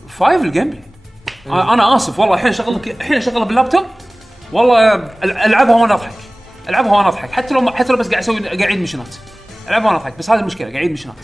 Five ال gameplay أنا آسف والله الحين اشغل الحين اشغلها باللابتوب والله ألعبها وأنا أضحك. ألعبها وأنا أضحك. حتى لو حتى لو بس قاعد أسوي قاعد اعيد مشنات ألعبها وأنا أضحك. بس هذه المشكلة قاعد اعيد مشنات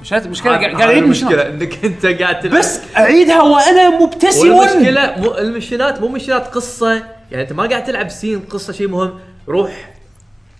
مشكلة المشكلة قاعد قاعد اعيد المشكلة إنك أنت قاعد تلعب. بس أعيدها وأنا مبتسم. والمشكلة مو المشينات مو مشينات قصة. يعني أنت ما قاعد تلعب scene قصة شيء مهم. روح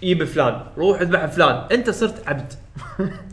جيب فلان. روح اذبح فلان. أنت صرت عبد.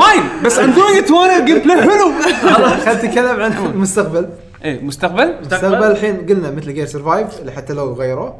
Fine بس I'm doing it وأنا ال gameplay حلو خلينا نتكلم عن المستقبل إيه مستقبل؟ مستقبل. الحين قلنا Metal Gear Survive اللي حتى لو غيروه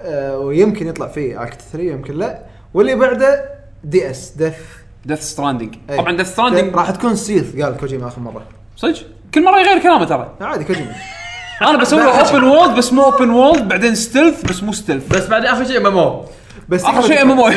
آه ويمكن يطلع فيه act 3 يمكن لا. واللي بعده DS Death Death Stranding. طبعا Death Stranding راح تكون سيث قال كوجيما آخر مرة. صدق؟ كل مرة يغير كلامه ترى. عادي كوجيما أنا بسوي open world بس مو open world بعدين stealth بس مو stealth بس بعد آخر شيء ام ام أو بس آخر تكفى- شيء MMO.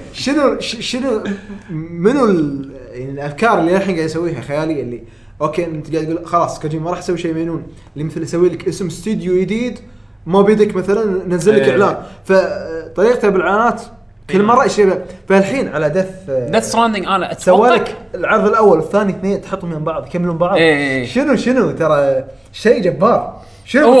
شنو ش- شنو منو ال- يعني الأفكار اللي الحين قاعد يسويها خياليه اللي أوكي انت قاعد تقول خلاص كوجيما ما راح يسوي شيء مجنون اللي مثل يسوي لك اسم استوديو جديد ما بيدك مثلا نزل لك إيه. إعلان فطريقته بالإعلانات كل مرة شيء فالحين على Death Death Stranding أنا سوى أتوقع لك العرض الأول والثاني اثنين تحطهم من بعض يكملون بعض إيه، إيه. شنو شنو ترى شيء جبار شنو هو؟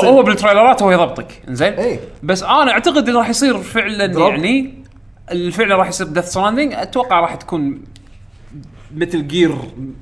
هو بالتريلرات هو يضبطك إنزين إيه. بس أنا أعتقد إنه راح يصير فعلا. يعني الفعل اللي راح يصير Death Stranding أتوقع راح تكون Metal Gear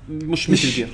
مش Metal؟ Gear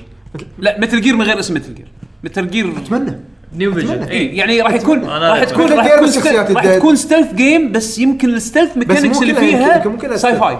لا Metal Gear من غير اسم Metal Gear Metal Gear أتمنى new vision. اي يعني راح يكون راح تكون مثل راح تكون stealth- راح. تكون stealth game بس يمكن ال stealth mechanics اللي فيها sci. fi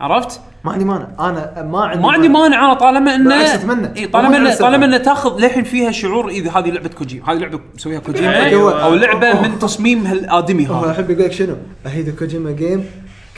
عرفت؟ ما عندي مانع أنا ما عندي ما عندي مانع أنا طالما انه أتمنى. اي طالما انه. طالما إنه تاخذ للحين فيها شعور إذا هذه لعبة كوجيما هذه لعبة مسويها كوجيما أيوة. أو لعبة من تصميم هالآدمي هذا أحب يقول لك شنو Hideo Kojima game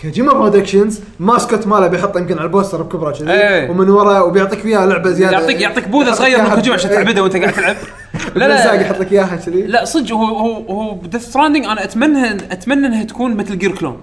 Kojima Productions mascot ماله بيحطه يمكن على البوستر بكبره كذي إيه. ومن ورا وبيعطيك فيها لعبة زيادة. يعطيك يعطيك بوذه يعطيك صغير من كوجيما عشان ب- تعبده وأنت قاعد تلعب. لا لا يحط لك إياها كذي. لا صدق هو هو هو Death Stranding أنا أتمنى أتمنى إنها تكون Metal Gear clone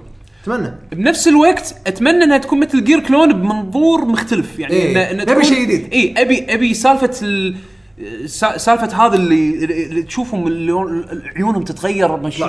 أتمنى. بنفس الوقت أتمنى إنها تكون Metal Gear clone بمنظور مختلف يعني إيه. إن- نبي شيء جديد. اي ابي أبي سالفة ال سالفة هذا اللي, اللي تشوفهم اللي عيونهم تتغير مش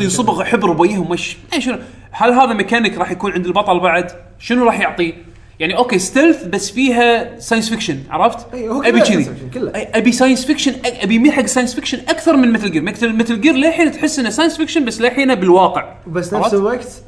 يصبغ حبر بوجههم مش إيه شنو. هل هذا ميكانيك راح يكون عند البطل بعد؟ شنو راح يعطيه يعني أوكي stealth بس فيها science fiction عرفت؟ إيه، أبي كذي. أبي science fiction أبي يميل حق science fiction أكثر من Metal Gear Metal Metal Gear للحين تحس إنه science fiction بس للحين بالواقع. بس؟ نفس الوقت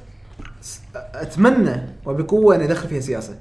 أتمنى وبقوة إنه يدخل فيها سياسة.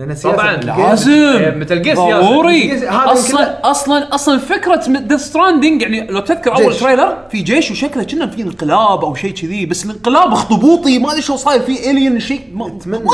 لأن طبعاً، لازم Metal Gear سياسة. ضروري أصلا أصلا أصلا فكرة Death Stranding يعني لو تذكر أول. trailer في جيش وشكله كنا في انقلاب أو شيء كذي بس الانقلاب أخطبوطي ما أدري شو صاير في alien شيء ما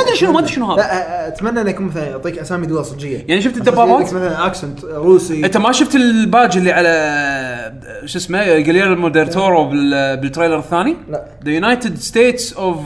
أدري شنو ما أدري شنو هذا لا أتمنى انه يكون مثلا يعطيك أسامي دول صجية يعني شفت الدبابات؟ مثلا accent روسي أنت ما شفت الباج اللي على شو اسمه جليرمو ديل تورو بال- بال trailer الثاني؟ لا. the United States of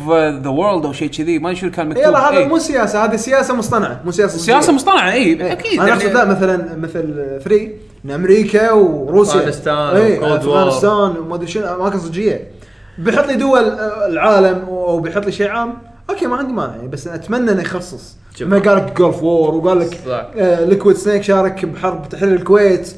the world أو شيء كذي ما أدري شو كان مكتوب يلا هذا إيه. مو سياسة هذه سياسة مصطنعة مو سياسة سياسة. مصطنعه إي إيه. أكيد أنا أقصد لا مثلا Metal 3 ان أمريكا وروسيا أفغانستان اي وكولد أفغانستان وما أدري شنو اماكن صجيه بيحط لي دول آه، العالم وبيحط لي شيء عام أوكي ما عندي مانع يعني بس أتمنى إنه يخصص. ما قال لك Gulf War وقال لك. آه Liquid Snake شارك بحرب تحرير الكويت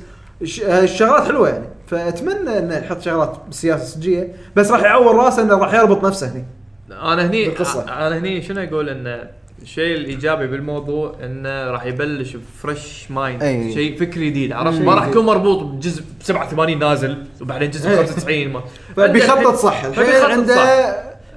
ش- آه، الشغلات حلوة يعني فأتمنى إنه يحط شغلات بالسياسة الصجيه بس راح يعور راسه إنه راح يربط نفسه هني أنا هني بالقصة. أنا هني شنو أقول إنه الشيء الإيجابي بالموضوع إنه راح يبلش ب fresh mind أي. شيء فكري جديد عرفت ما راح. يكون مربوط بجزء ب 87 نازل وبعدين جزء أي. 95 ما فبيخطط صح الحين عنده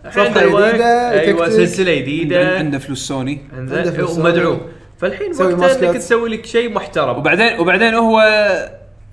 عنده الوقت، جديدة أيوه. سلسلة جديدة عنده فلوس سوني عنده فلوس. ومدعوم فالحين وقته إنك. تسوي لك شيء محترم وبعدين وبعدين هو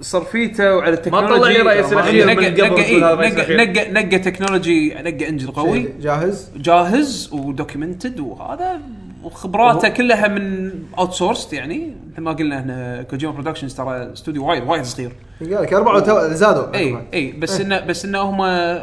صرفيته وعلى ال technology طلع لي رئيس نقى نقى إيه، نقى technology نقى engine قوي. شيء جاهز. جاهز و documented وهذا وخبراته كلها من outsourced يعني. مثل ما قلنا إحنا Kojima Productions ترى استوديو وايد وايد صغير. قال لك أربعة تو- زادوا اي اي بس انه بس انه هم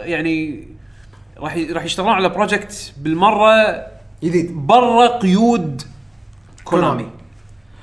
يعني راح راح يشتغلون على project بالمرة جديد. برا قيود كونامي؟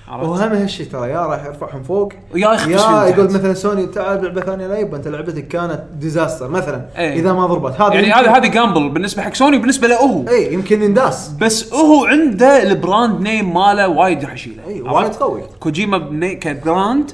وهم هالشيء ترى يا راح يرفعهم فوق يا يا يقول. مثلا سوني تعال لعبة ثانية لا يبا أنت لعبتك كانت disaster مثلا إيه. إذا ما ضربت. هذا يعني هذا هذه gamble بالنسبة حق سوني وبالنسبة له هو. اي يمكن ينداس. بس هو عنده ال brand name ماله وايد راح يشيله. اي؟ وايد قوي. كوجيما ك brand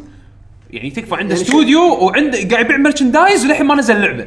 يعني تكفى عنده يعني استوديو وعنده قاعد يبيع merchandise وللحين ما نزل لعبة.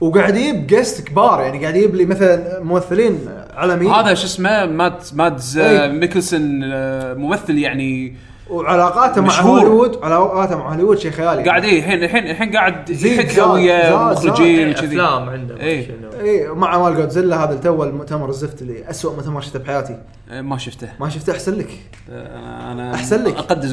وقاعد يجيب guests كبار يعني قاعد يجيب لي مثلا ممثلين عالميين هذا شو اسمه مات مادس آه، إي. ميكلسون آه، ممثل يعني وعلاقاته مع مشهور. هوليوود علاقاته مع هوليوود شيء خيالي قاعد إيه الحين الحين الحين قاعد زيد يحكى زاد- ويا زاد- مخرجين زاد. وكذي أفلام عنده ما إيه. شنو. اي مع مال جودزيلا هذا تو المؤتمر الزفت اللي اسوء مؤتمر شفته بحياتي آه، ما شفته ما شفته أحسن لك آه، أنا أحسن لك. أقدس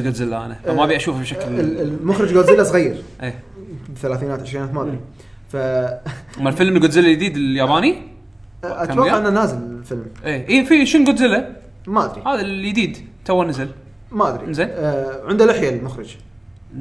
جودزيلا أنا فما أبي أشوفه ال- بشكل المخرج جودزيلا صغير إيه بالثلاثينات عشرينات ما أدري ف اما الفيلم جودزيلا الجديد الياباني أتوقع كم إنه نازل الفيلم. إيه إيه في شن جودزيلا؟ ما أدري. هذا الجديد تو نزل. ما أدري. زين. آه عنده لحية المخرج.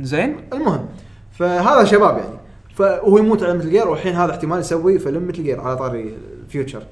زين. المهم فهذا شباب يعني. فهو يموت على مثل جير والحين هذا احتمال يسوي فيلم مثل جير على طاري الفيوتشر.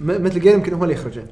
مثل جير يمكن هو اللي يخرجه.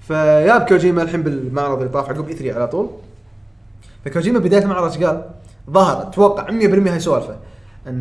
فياب كوجيما الحين بالمعرض اللي طاف عقب اي 3 على طول. فكوجيما بداية المعرض قال؟ ظهر أتوقع 100% هاي سوالفه. إن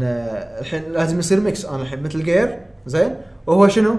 الحين لازم يصير ميكس أنا الحين مثل جير زين. وهو شنو؟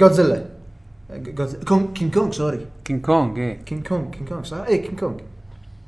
جودزيلا كينج كونغ سوري كينج كونج إيه كينج كونغ كينج كونغ صح؟ اي كينج كونغ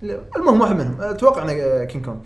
لا، المهم واحد منهم. أتوقع إنه كينج كونغ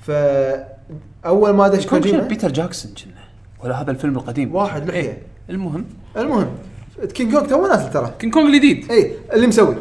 فاول ما دش كونج شنو؟ كوجيما بيتر جاكسون كنا. ولا هذا الفيلم القديم. واحد لحية. إيه. المهم. المهم كينج كونغ تو نازل ترى. كينج كونج الجديد. اي اللي مسوي.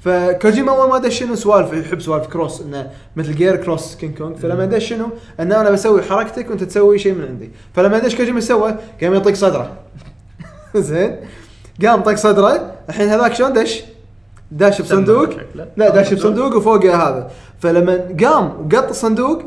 فكوجيما أول ما دش شنو؟ سوالف يحب سوالف كروس إنه مثل جير كروس كينج كونج فلما دش شنو؟ ان أنا بسوي حركتك وأنت تسوي شيء من عندي. فلما دش كوجيما سوى قام يطق صدره. زين. قام طق صدره. الحين هذاك شلون دش؟ داش بصندوق. لا داش بصندوق. وفوقه هذا. فلما قام وقط الصندوق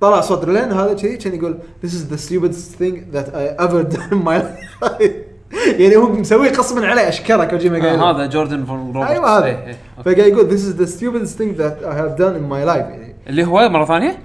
طلع صوت ريلين هذا كذي كان يقول This is the stupidest thing that I ever done in my life. يعني هو مسوي قصبا عليه اشكره كوجيما قايل آه هذا جوردن فوت روبرتس. أيوه هذا. إيه، إيه. فقاعد يقول this is the stupidest thing that I have done in my life. يعني اللي هو مرة ثانية؟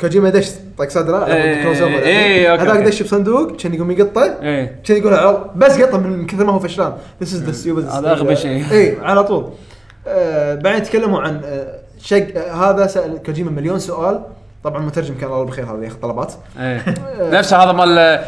كوجيما دش طق صدرة إيه، كروس أوفر. إيه، إيه، هذاك. دش بصندوق كان يقوم يقطه كان يقول بس قطه من كثر ما هو فشلان. This is the stupidest هذا thing. شيء. اي على طول. آه بعدين تكلموا عن آه شق آه هذا سأل كوجيما مليون سؤال. طبعا المترجم كان الله بالخير هذا ياخذ طلبات. إيه. نفس هذا مال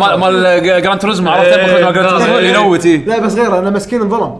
مال مال, جراند توريزمو عرفت؟ مخرج مال جراند توريزمو. ينوت. لا بس غير أنا مسكين انظلم.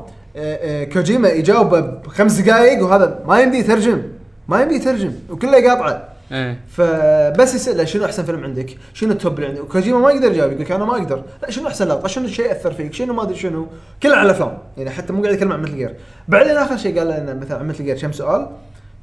كوجيما يجاوب بخمس دقائق وهذا ما يمدي يترجم. ما يمدي يترجم وكله يقاطعه. إيه فبس يساله شنو أحسن فيلم عندك؟ شنو ال top اللي عندك؟ وكوجيما ما يقدر يجاوب يقول لك أنا ما أقدر، لا شنو أحسن لقطة؟ شنو الشيء اثر فيك؟ شنو ما أدري شنو؟ كله على الافلام، يعني حتى مو قاعد يتكلم عن Metal Gear. بعدين آخر شيء قال لنا مثلا عن Metal Gear كم سؤال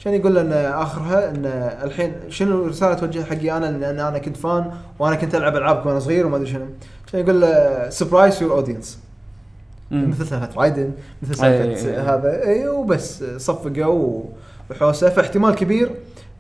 كان يقول لنا آخرها إن الحين شنو الرسالة توجه حقي أنا لأن أنا كنت fan وأنا كنت ألعب العابك وأنا صغير وما أدري شنو. كان يقول surprise your audience. مثل سالفة رايدن مثل أي- سالفة أي. هذا اي وبس صفقوا وحوسة فاحتمال كبير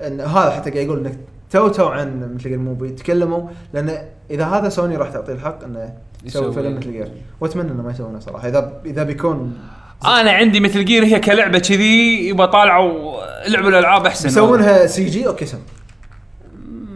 إن هذا حتى قاعد يقول إنك تو تو عن مثل جير موفي تكلموا لأن إذا هذا سوني راح تعطيه الحق إنه يسوي. فيلم مثل جير وأتمنى إنه ما يسوونه صراحة. إذا إذا بيكون أنا عندي مثل جير هي كلعبة كذي يبغى طالعوا لعبوا الألعاب أحسن. يسوونها سي جي أوكي سم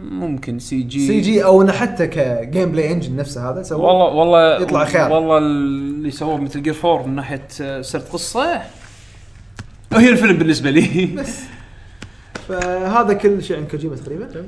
ممكن سي جي سي جي أو إنه حتى كجيم بلاي انجن نفسه هذا سووا والله والله يطلع خيار. والله اللي سووه Metal Gear 4 من ناحية آه، سرد قصة. هي الفيلم بالنسبة لي. فهذا كل شيء عن كوجيما تقريبا.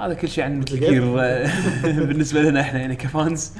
هذا كل شيء عن جير آه، بالنسبة لنا إحنا يعني ك fans.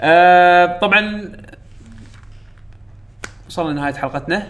آه، طبعا وصلنا لنهاية حلقتنا.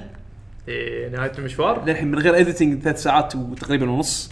إيه، نهاية المشوار. للحين من غير editing ثلاث ساعات وتقريبا ونص.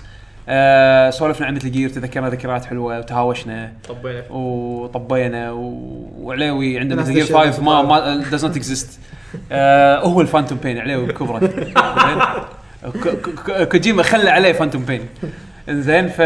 آه سولفنا عن Metal Gear تذكرنا ذكريات حلوة وتهاوشنا. طبينا. وطبينا و... وعليوي عنده مثل جير تشير 5 ما ما does not exist. آه هو الفانتوم بين عليوي بكبره. كوجيما خلى عليه فانتوم بين زين ف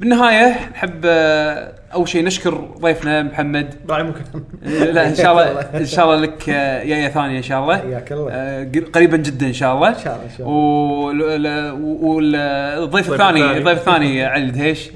بالنهاية نحب آه، أول شيء نشكر ضيفنا محمد. راعي ممكن. لا إن شاء الله إن شاء الله لك آه، يايه ثانية إن شاء الله. حياك الله. آه، قر- قريبا جدا إن شاء الله. إن شاء الله إن شاء الله. والضيف الضيف الثاني. الضيف الثاني علي الدهيش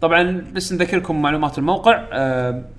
طبعا بس نذكركم معلومات الموقع.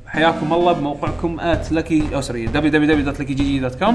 حياكم الله بموقعكم at Lucky أو sorry www.luckygg.com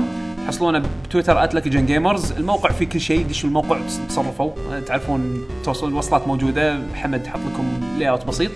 تحصلونه بتويتر at Lucky Gen Gamers الموقع فيه كل شيء دشوا الموقع تصرفوا. آه، تعرفون توصل الوصلات موجودة. محمد حط لكم layout بسيط.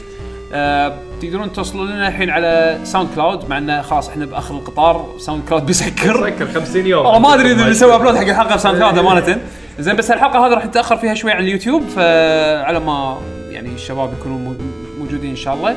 آه، تقدرون توصلون لنا الحين على ساوند كلاود مع إنه خلاص إحنا بآخر القطار. ساوند كلاود بيسكر سكر 50 يوم. والله ما أدري إذا بنسوي upload حق الحلقة بساوند كلاود أمانة. زين بس الحلقة هذه راح نتأخر فيها شوي عن اليوتيوب فعلى ما يعني الشباب يكونوا مو- موجودين إن شاء الله.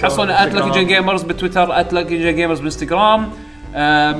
تحصلون at Lucky انستغرام. Gen Gamers بتويتر at Lucky Gen Gamers بالانستغرام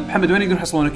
محمد وين يقدرون يحصلونك؟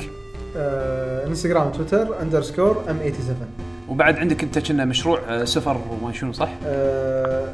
آه، إنستغرام تويتر underscore M 87 وبعد عندك انت كنا مشروع آه، سفر وما شنو صح؟ آه،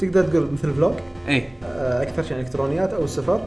تقدر تقول مثل vlog اي أكثر شيء إلكترونيات أو السفر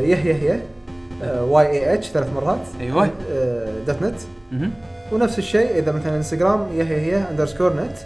يه يه يه واي اي اتش ثلاث مرات أيوة. آه، دوت نت. ونفس الشيء إذا مثلا إنستغرام يه يه يه اندرسكور نت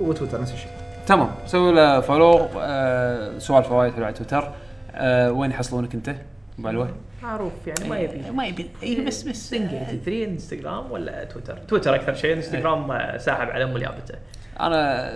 وتويتر نفس الشيء. تمام. سووا له فولو آه سؤال فوائد على تويتر. آه وين يحصلونك أنت؟ بالو معروف يعني ما إيه، يبي. ما يبي. اي بس بس. 3 انستغرام ولا تويتر؟ تويتر أكثر شيء انستغرام إيه. آه، ساحب على ام اليابته أنا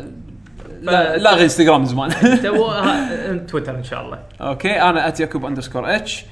لا لاغي انستغرام زمان. آه، تويتر إن شاء الله. okay. أنا at يكوب underscore H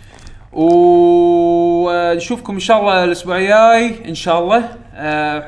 آه، ونشوفكم إن شاء الله الأسبوع الجاي. إن شاء الله.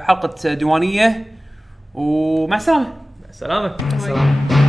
حلقة ديوانية. ومع السلامه مع السلامه مع السلامه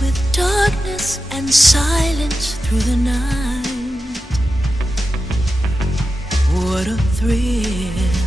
with darkness and silence through the night. What a thrill!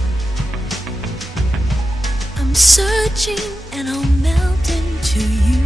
searching and I'll melt into you.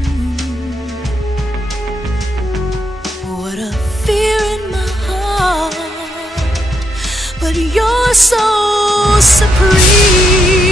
What a fear in my heart, but you're so supreme.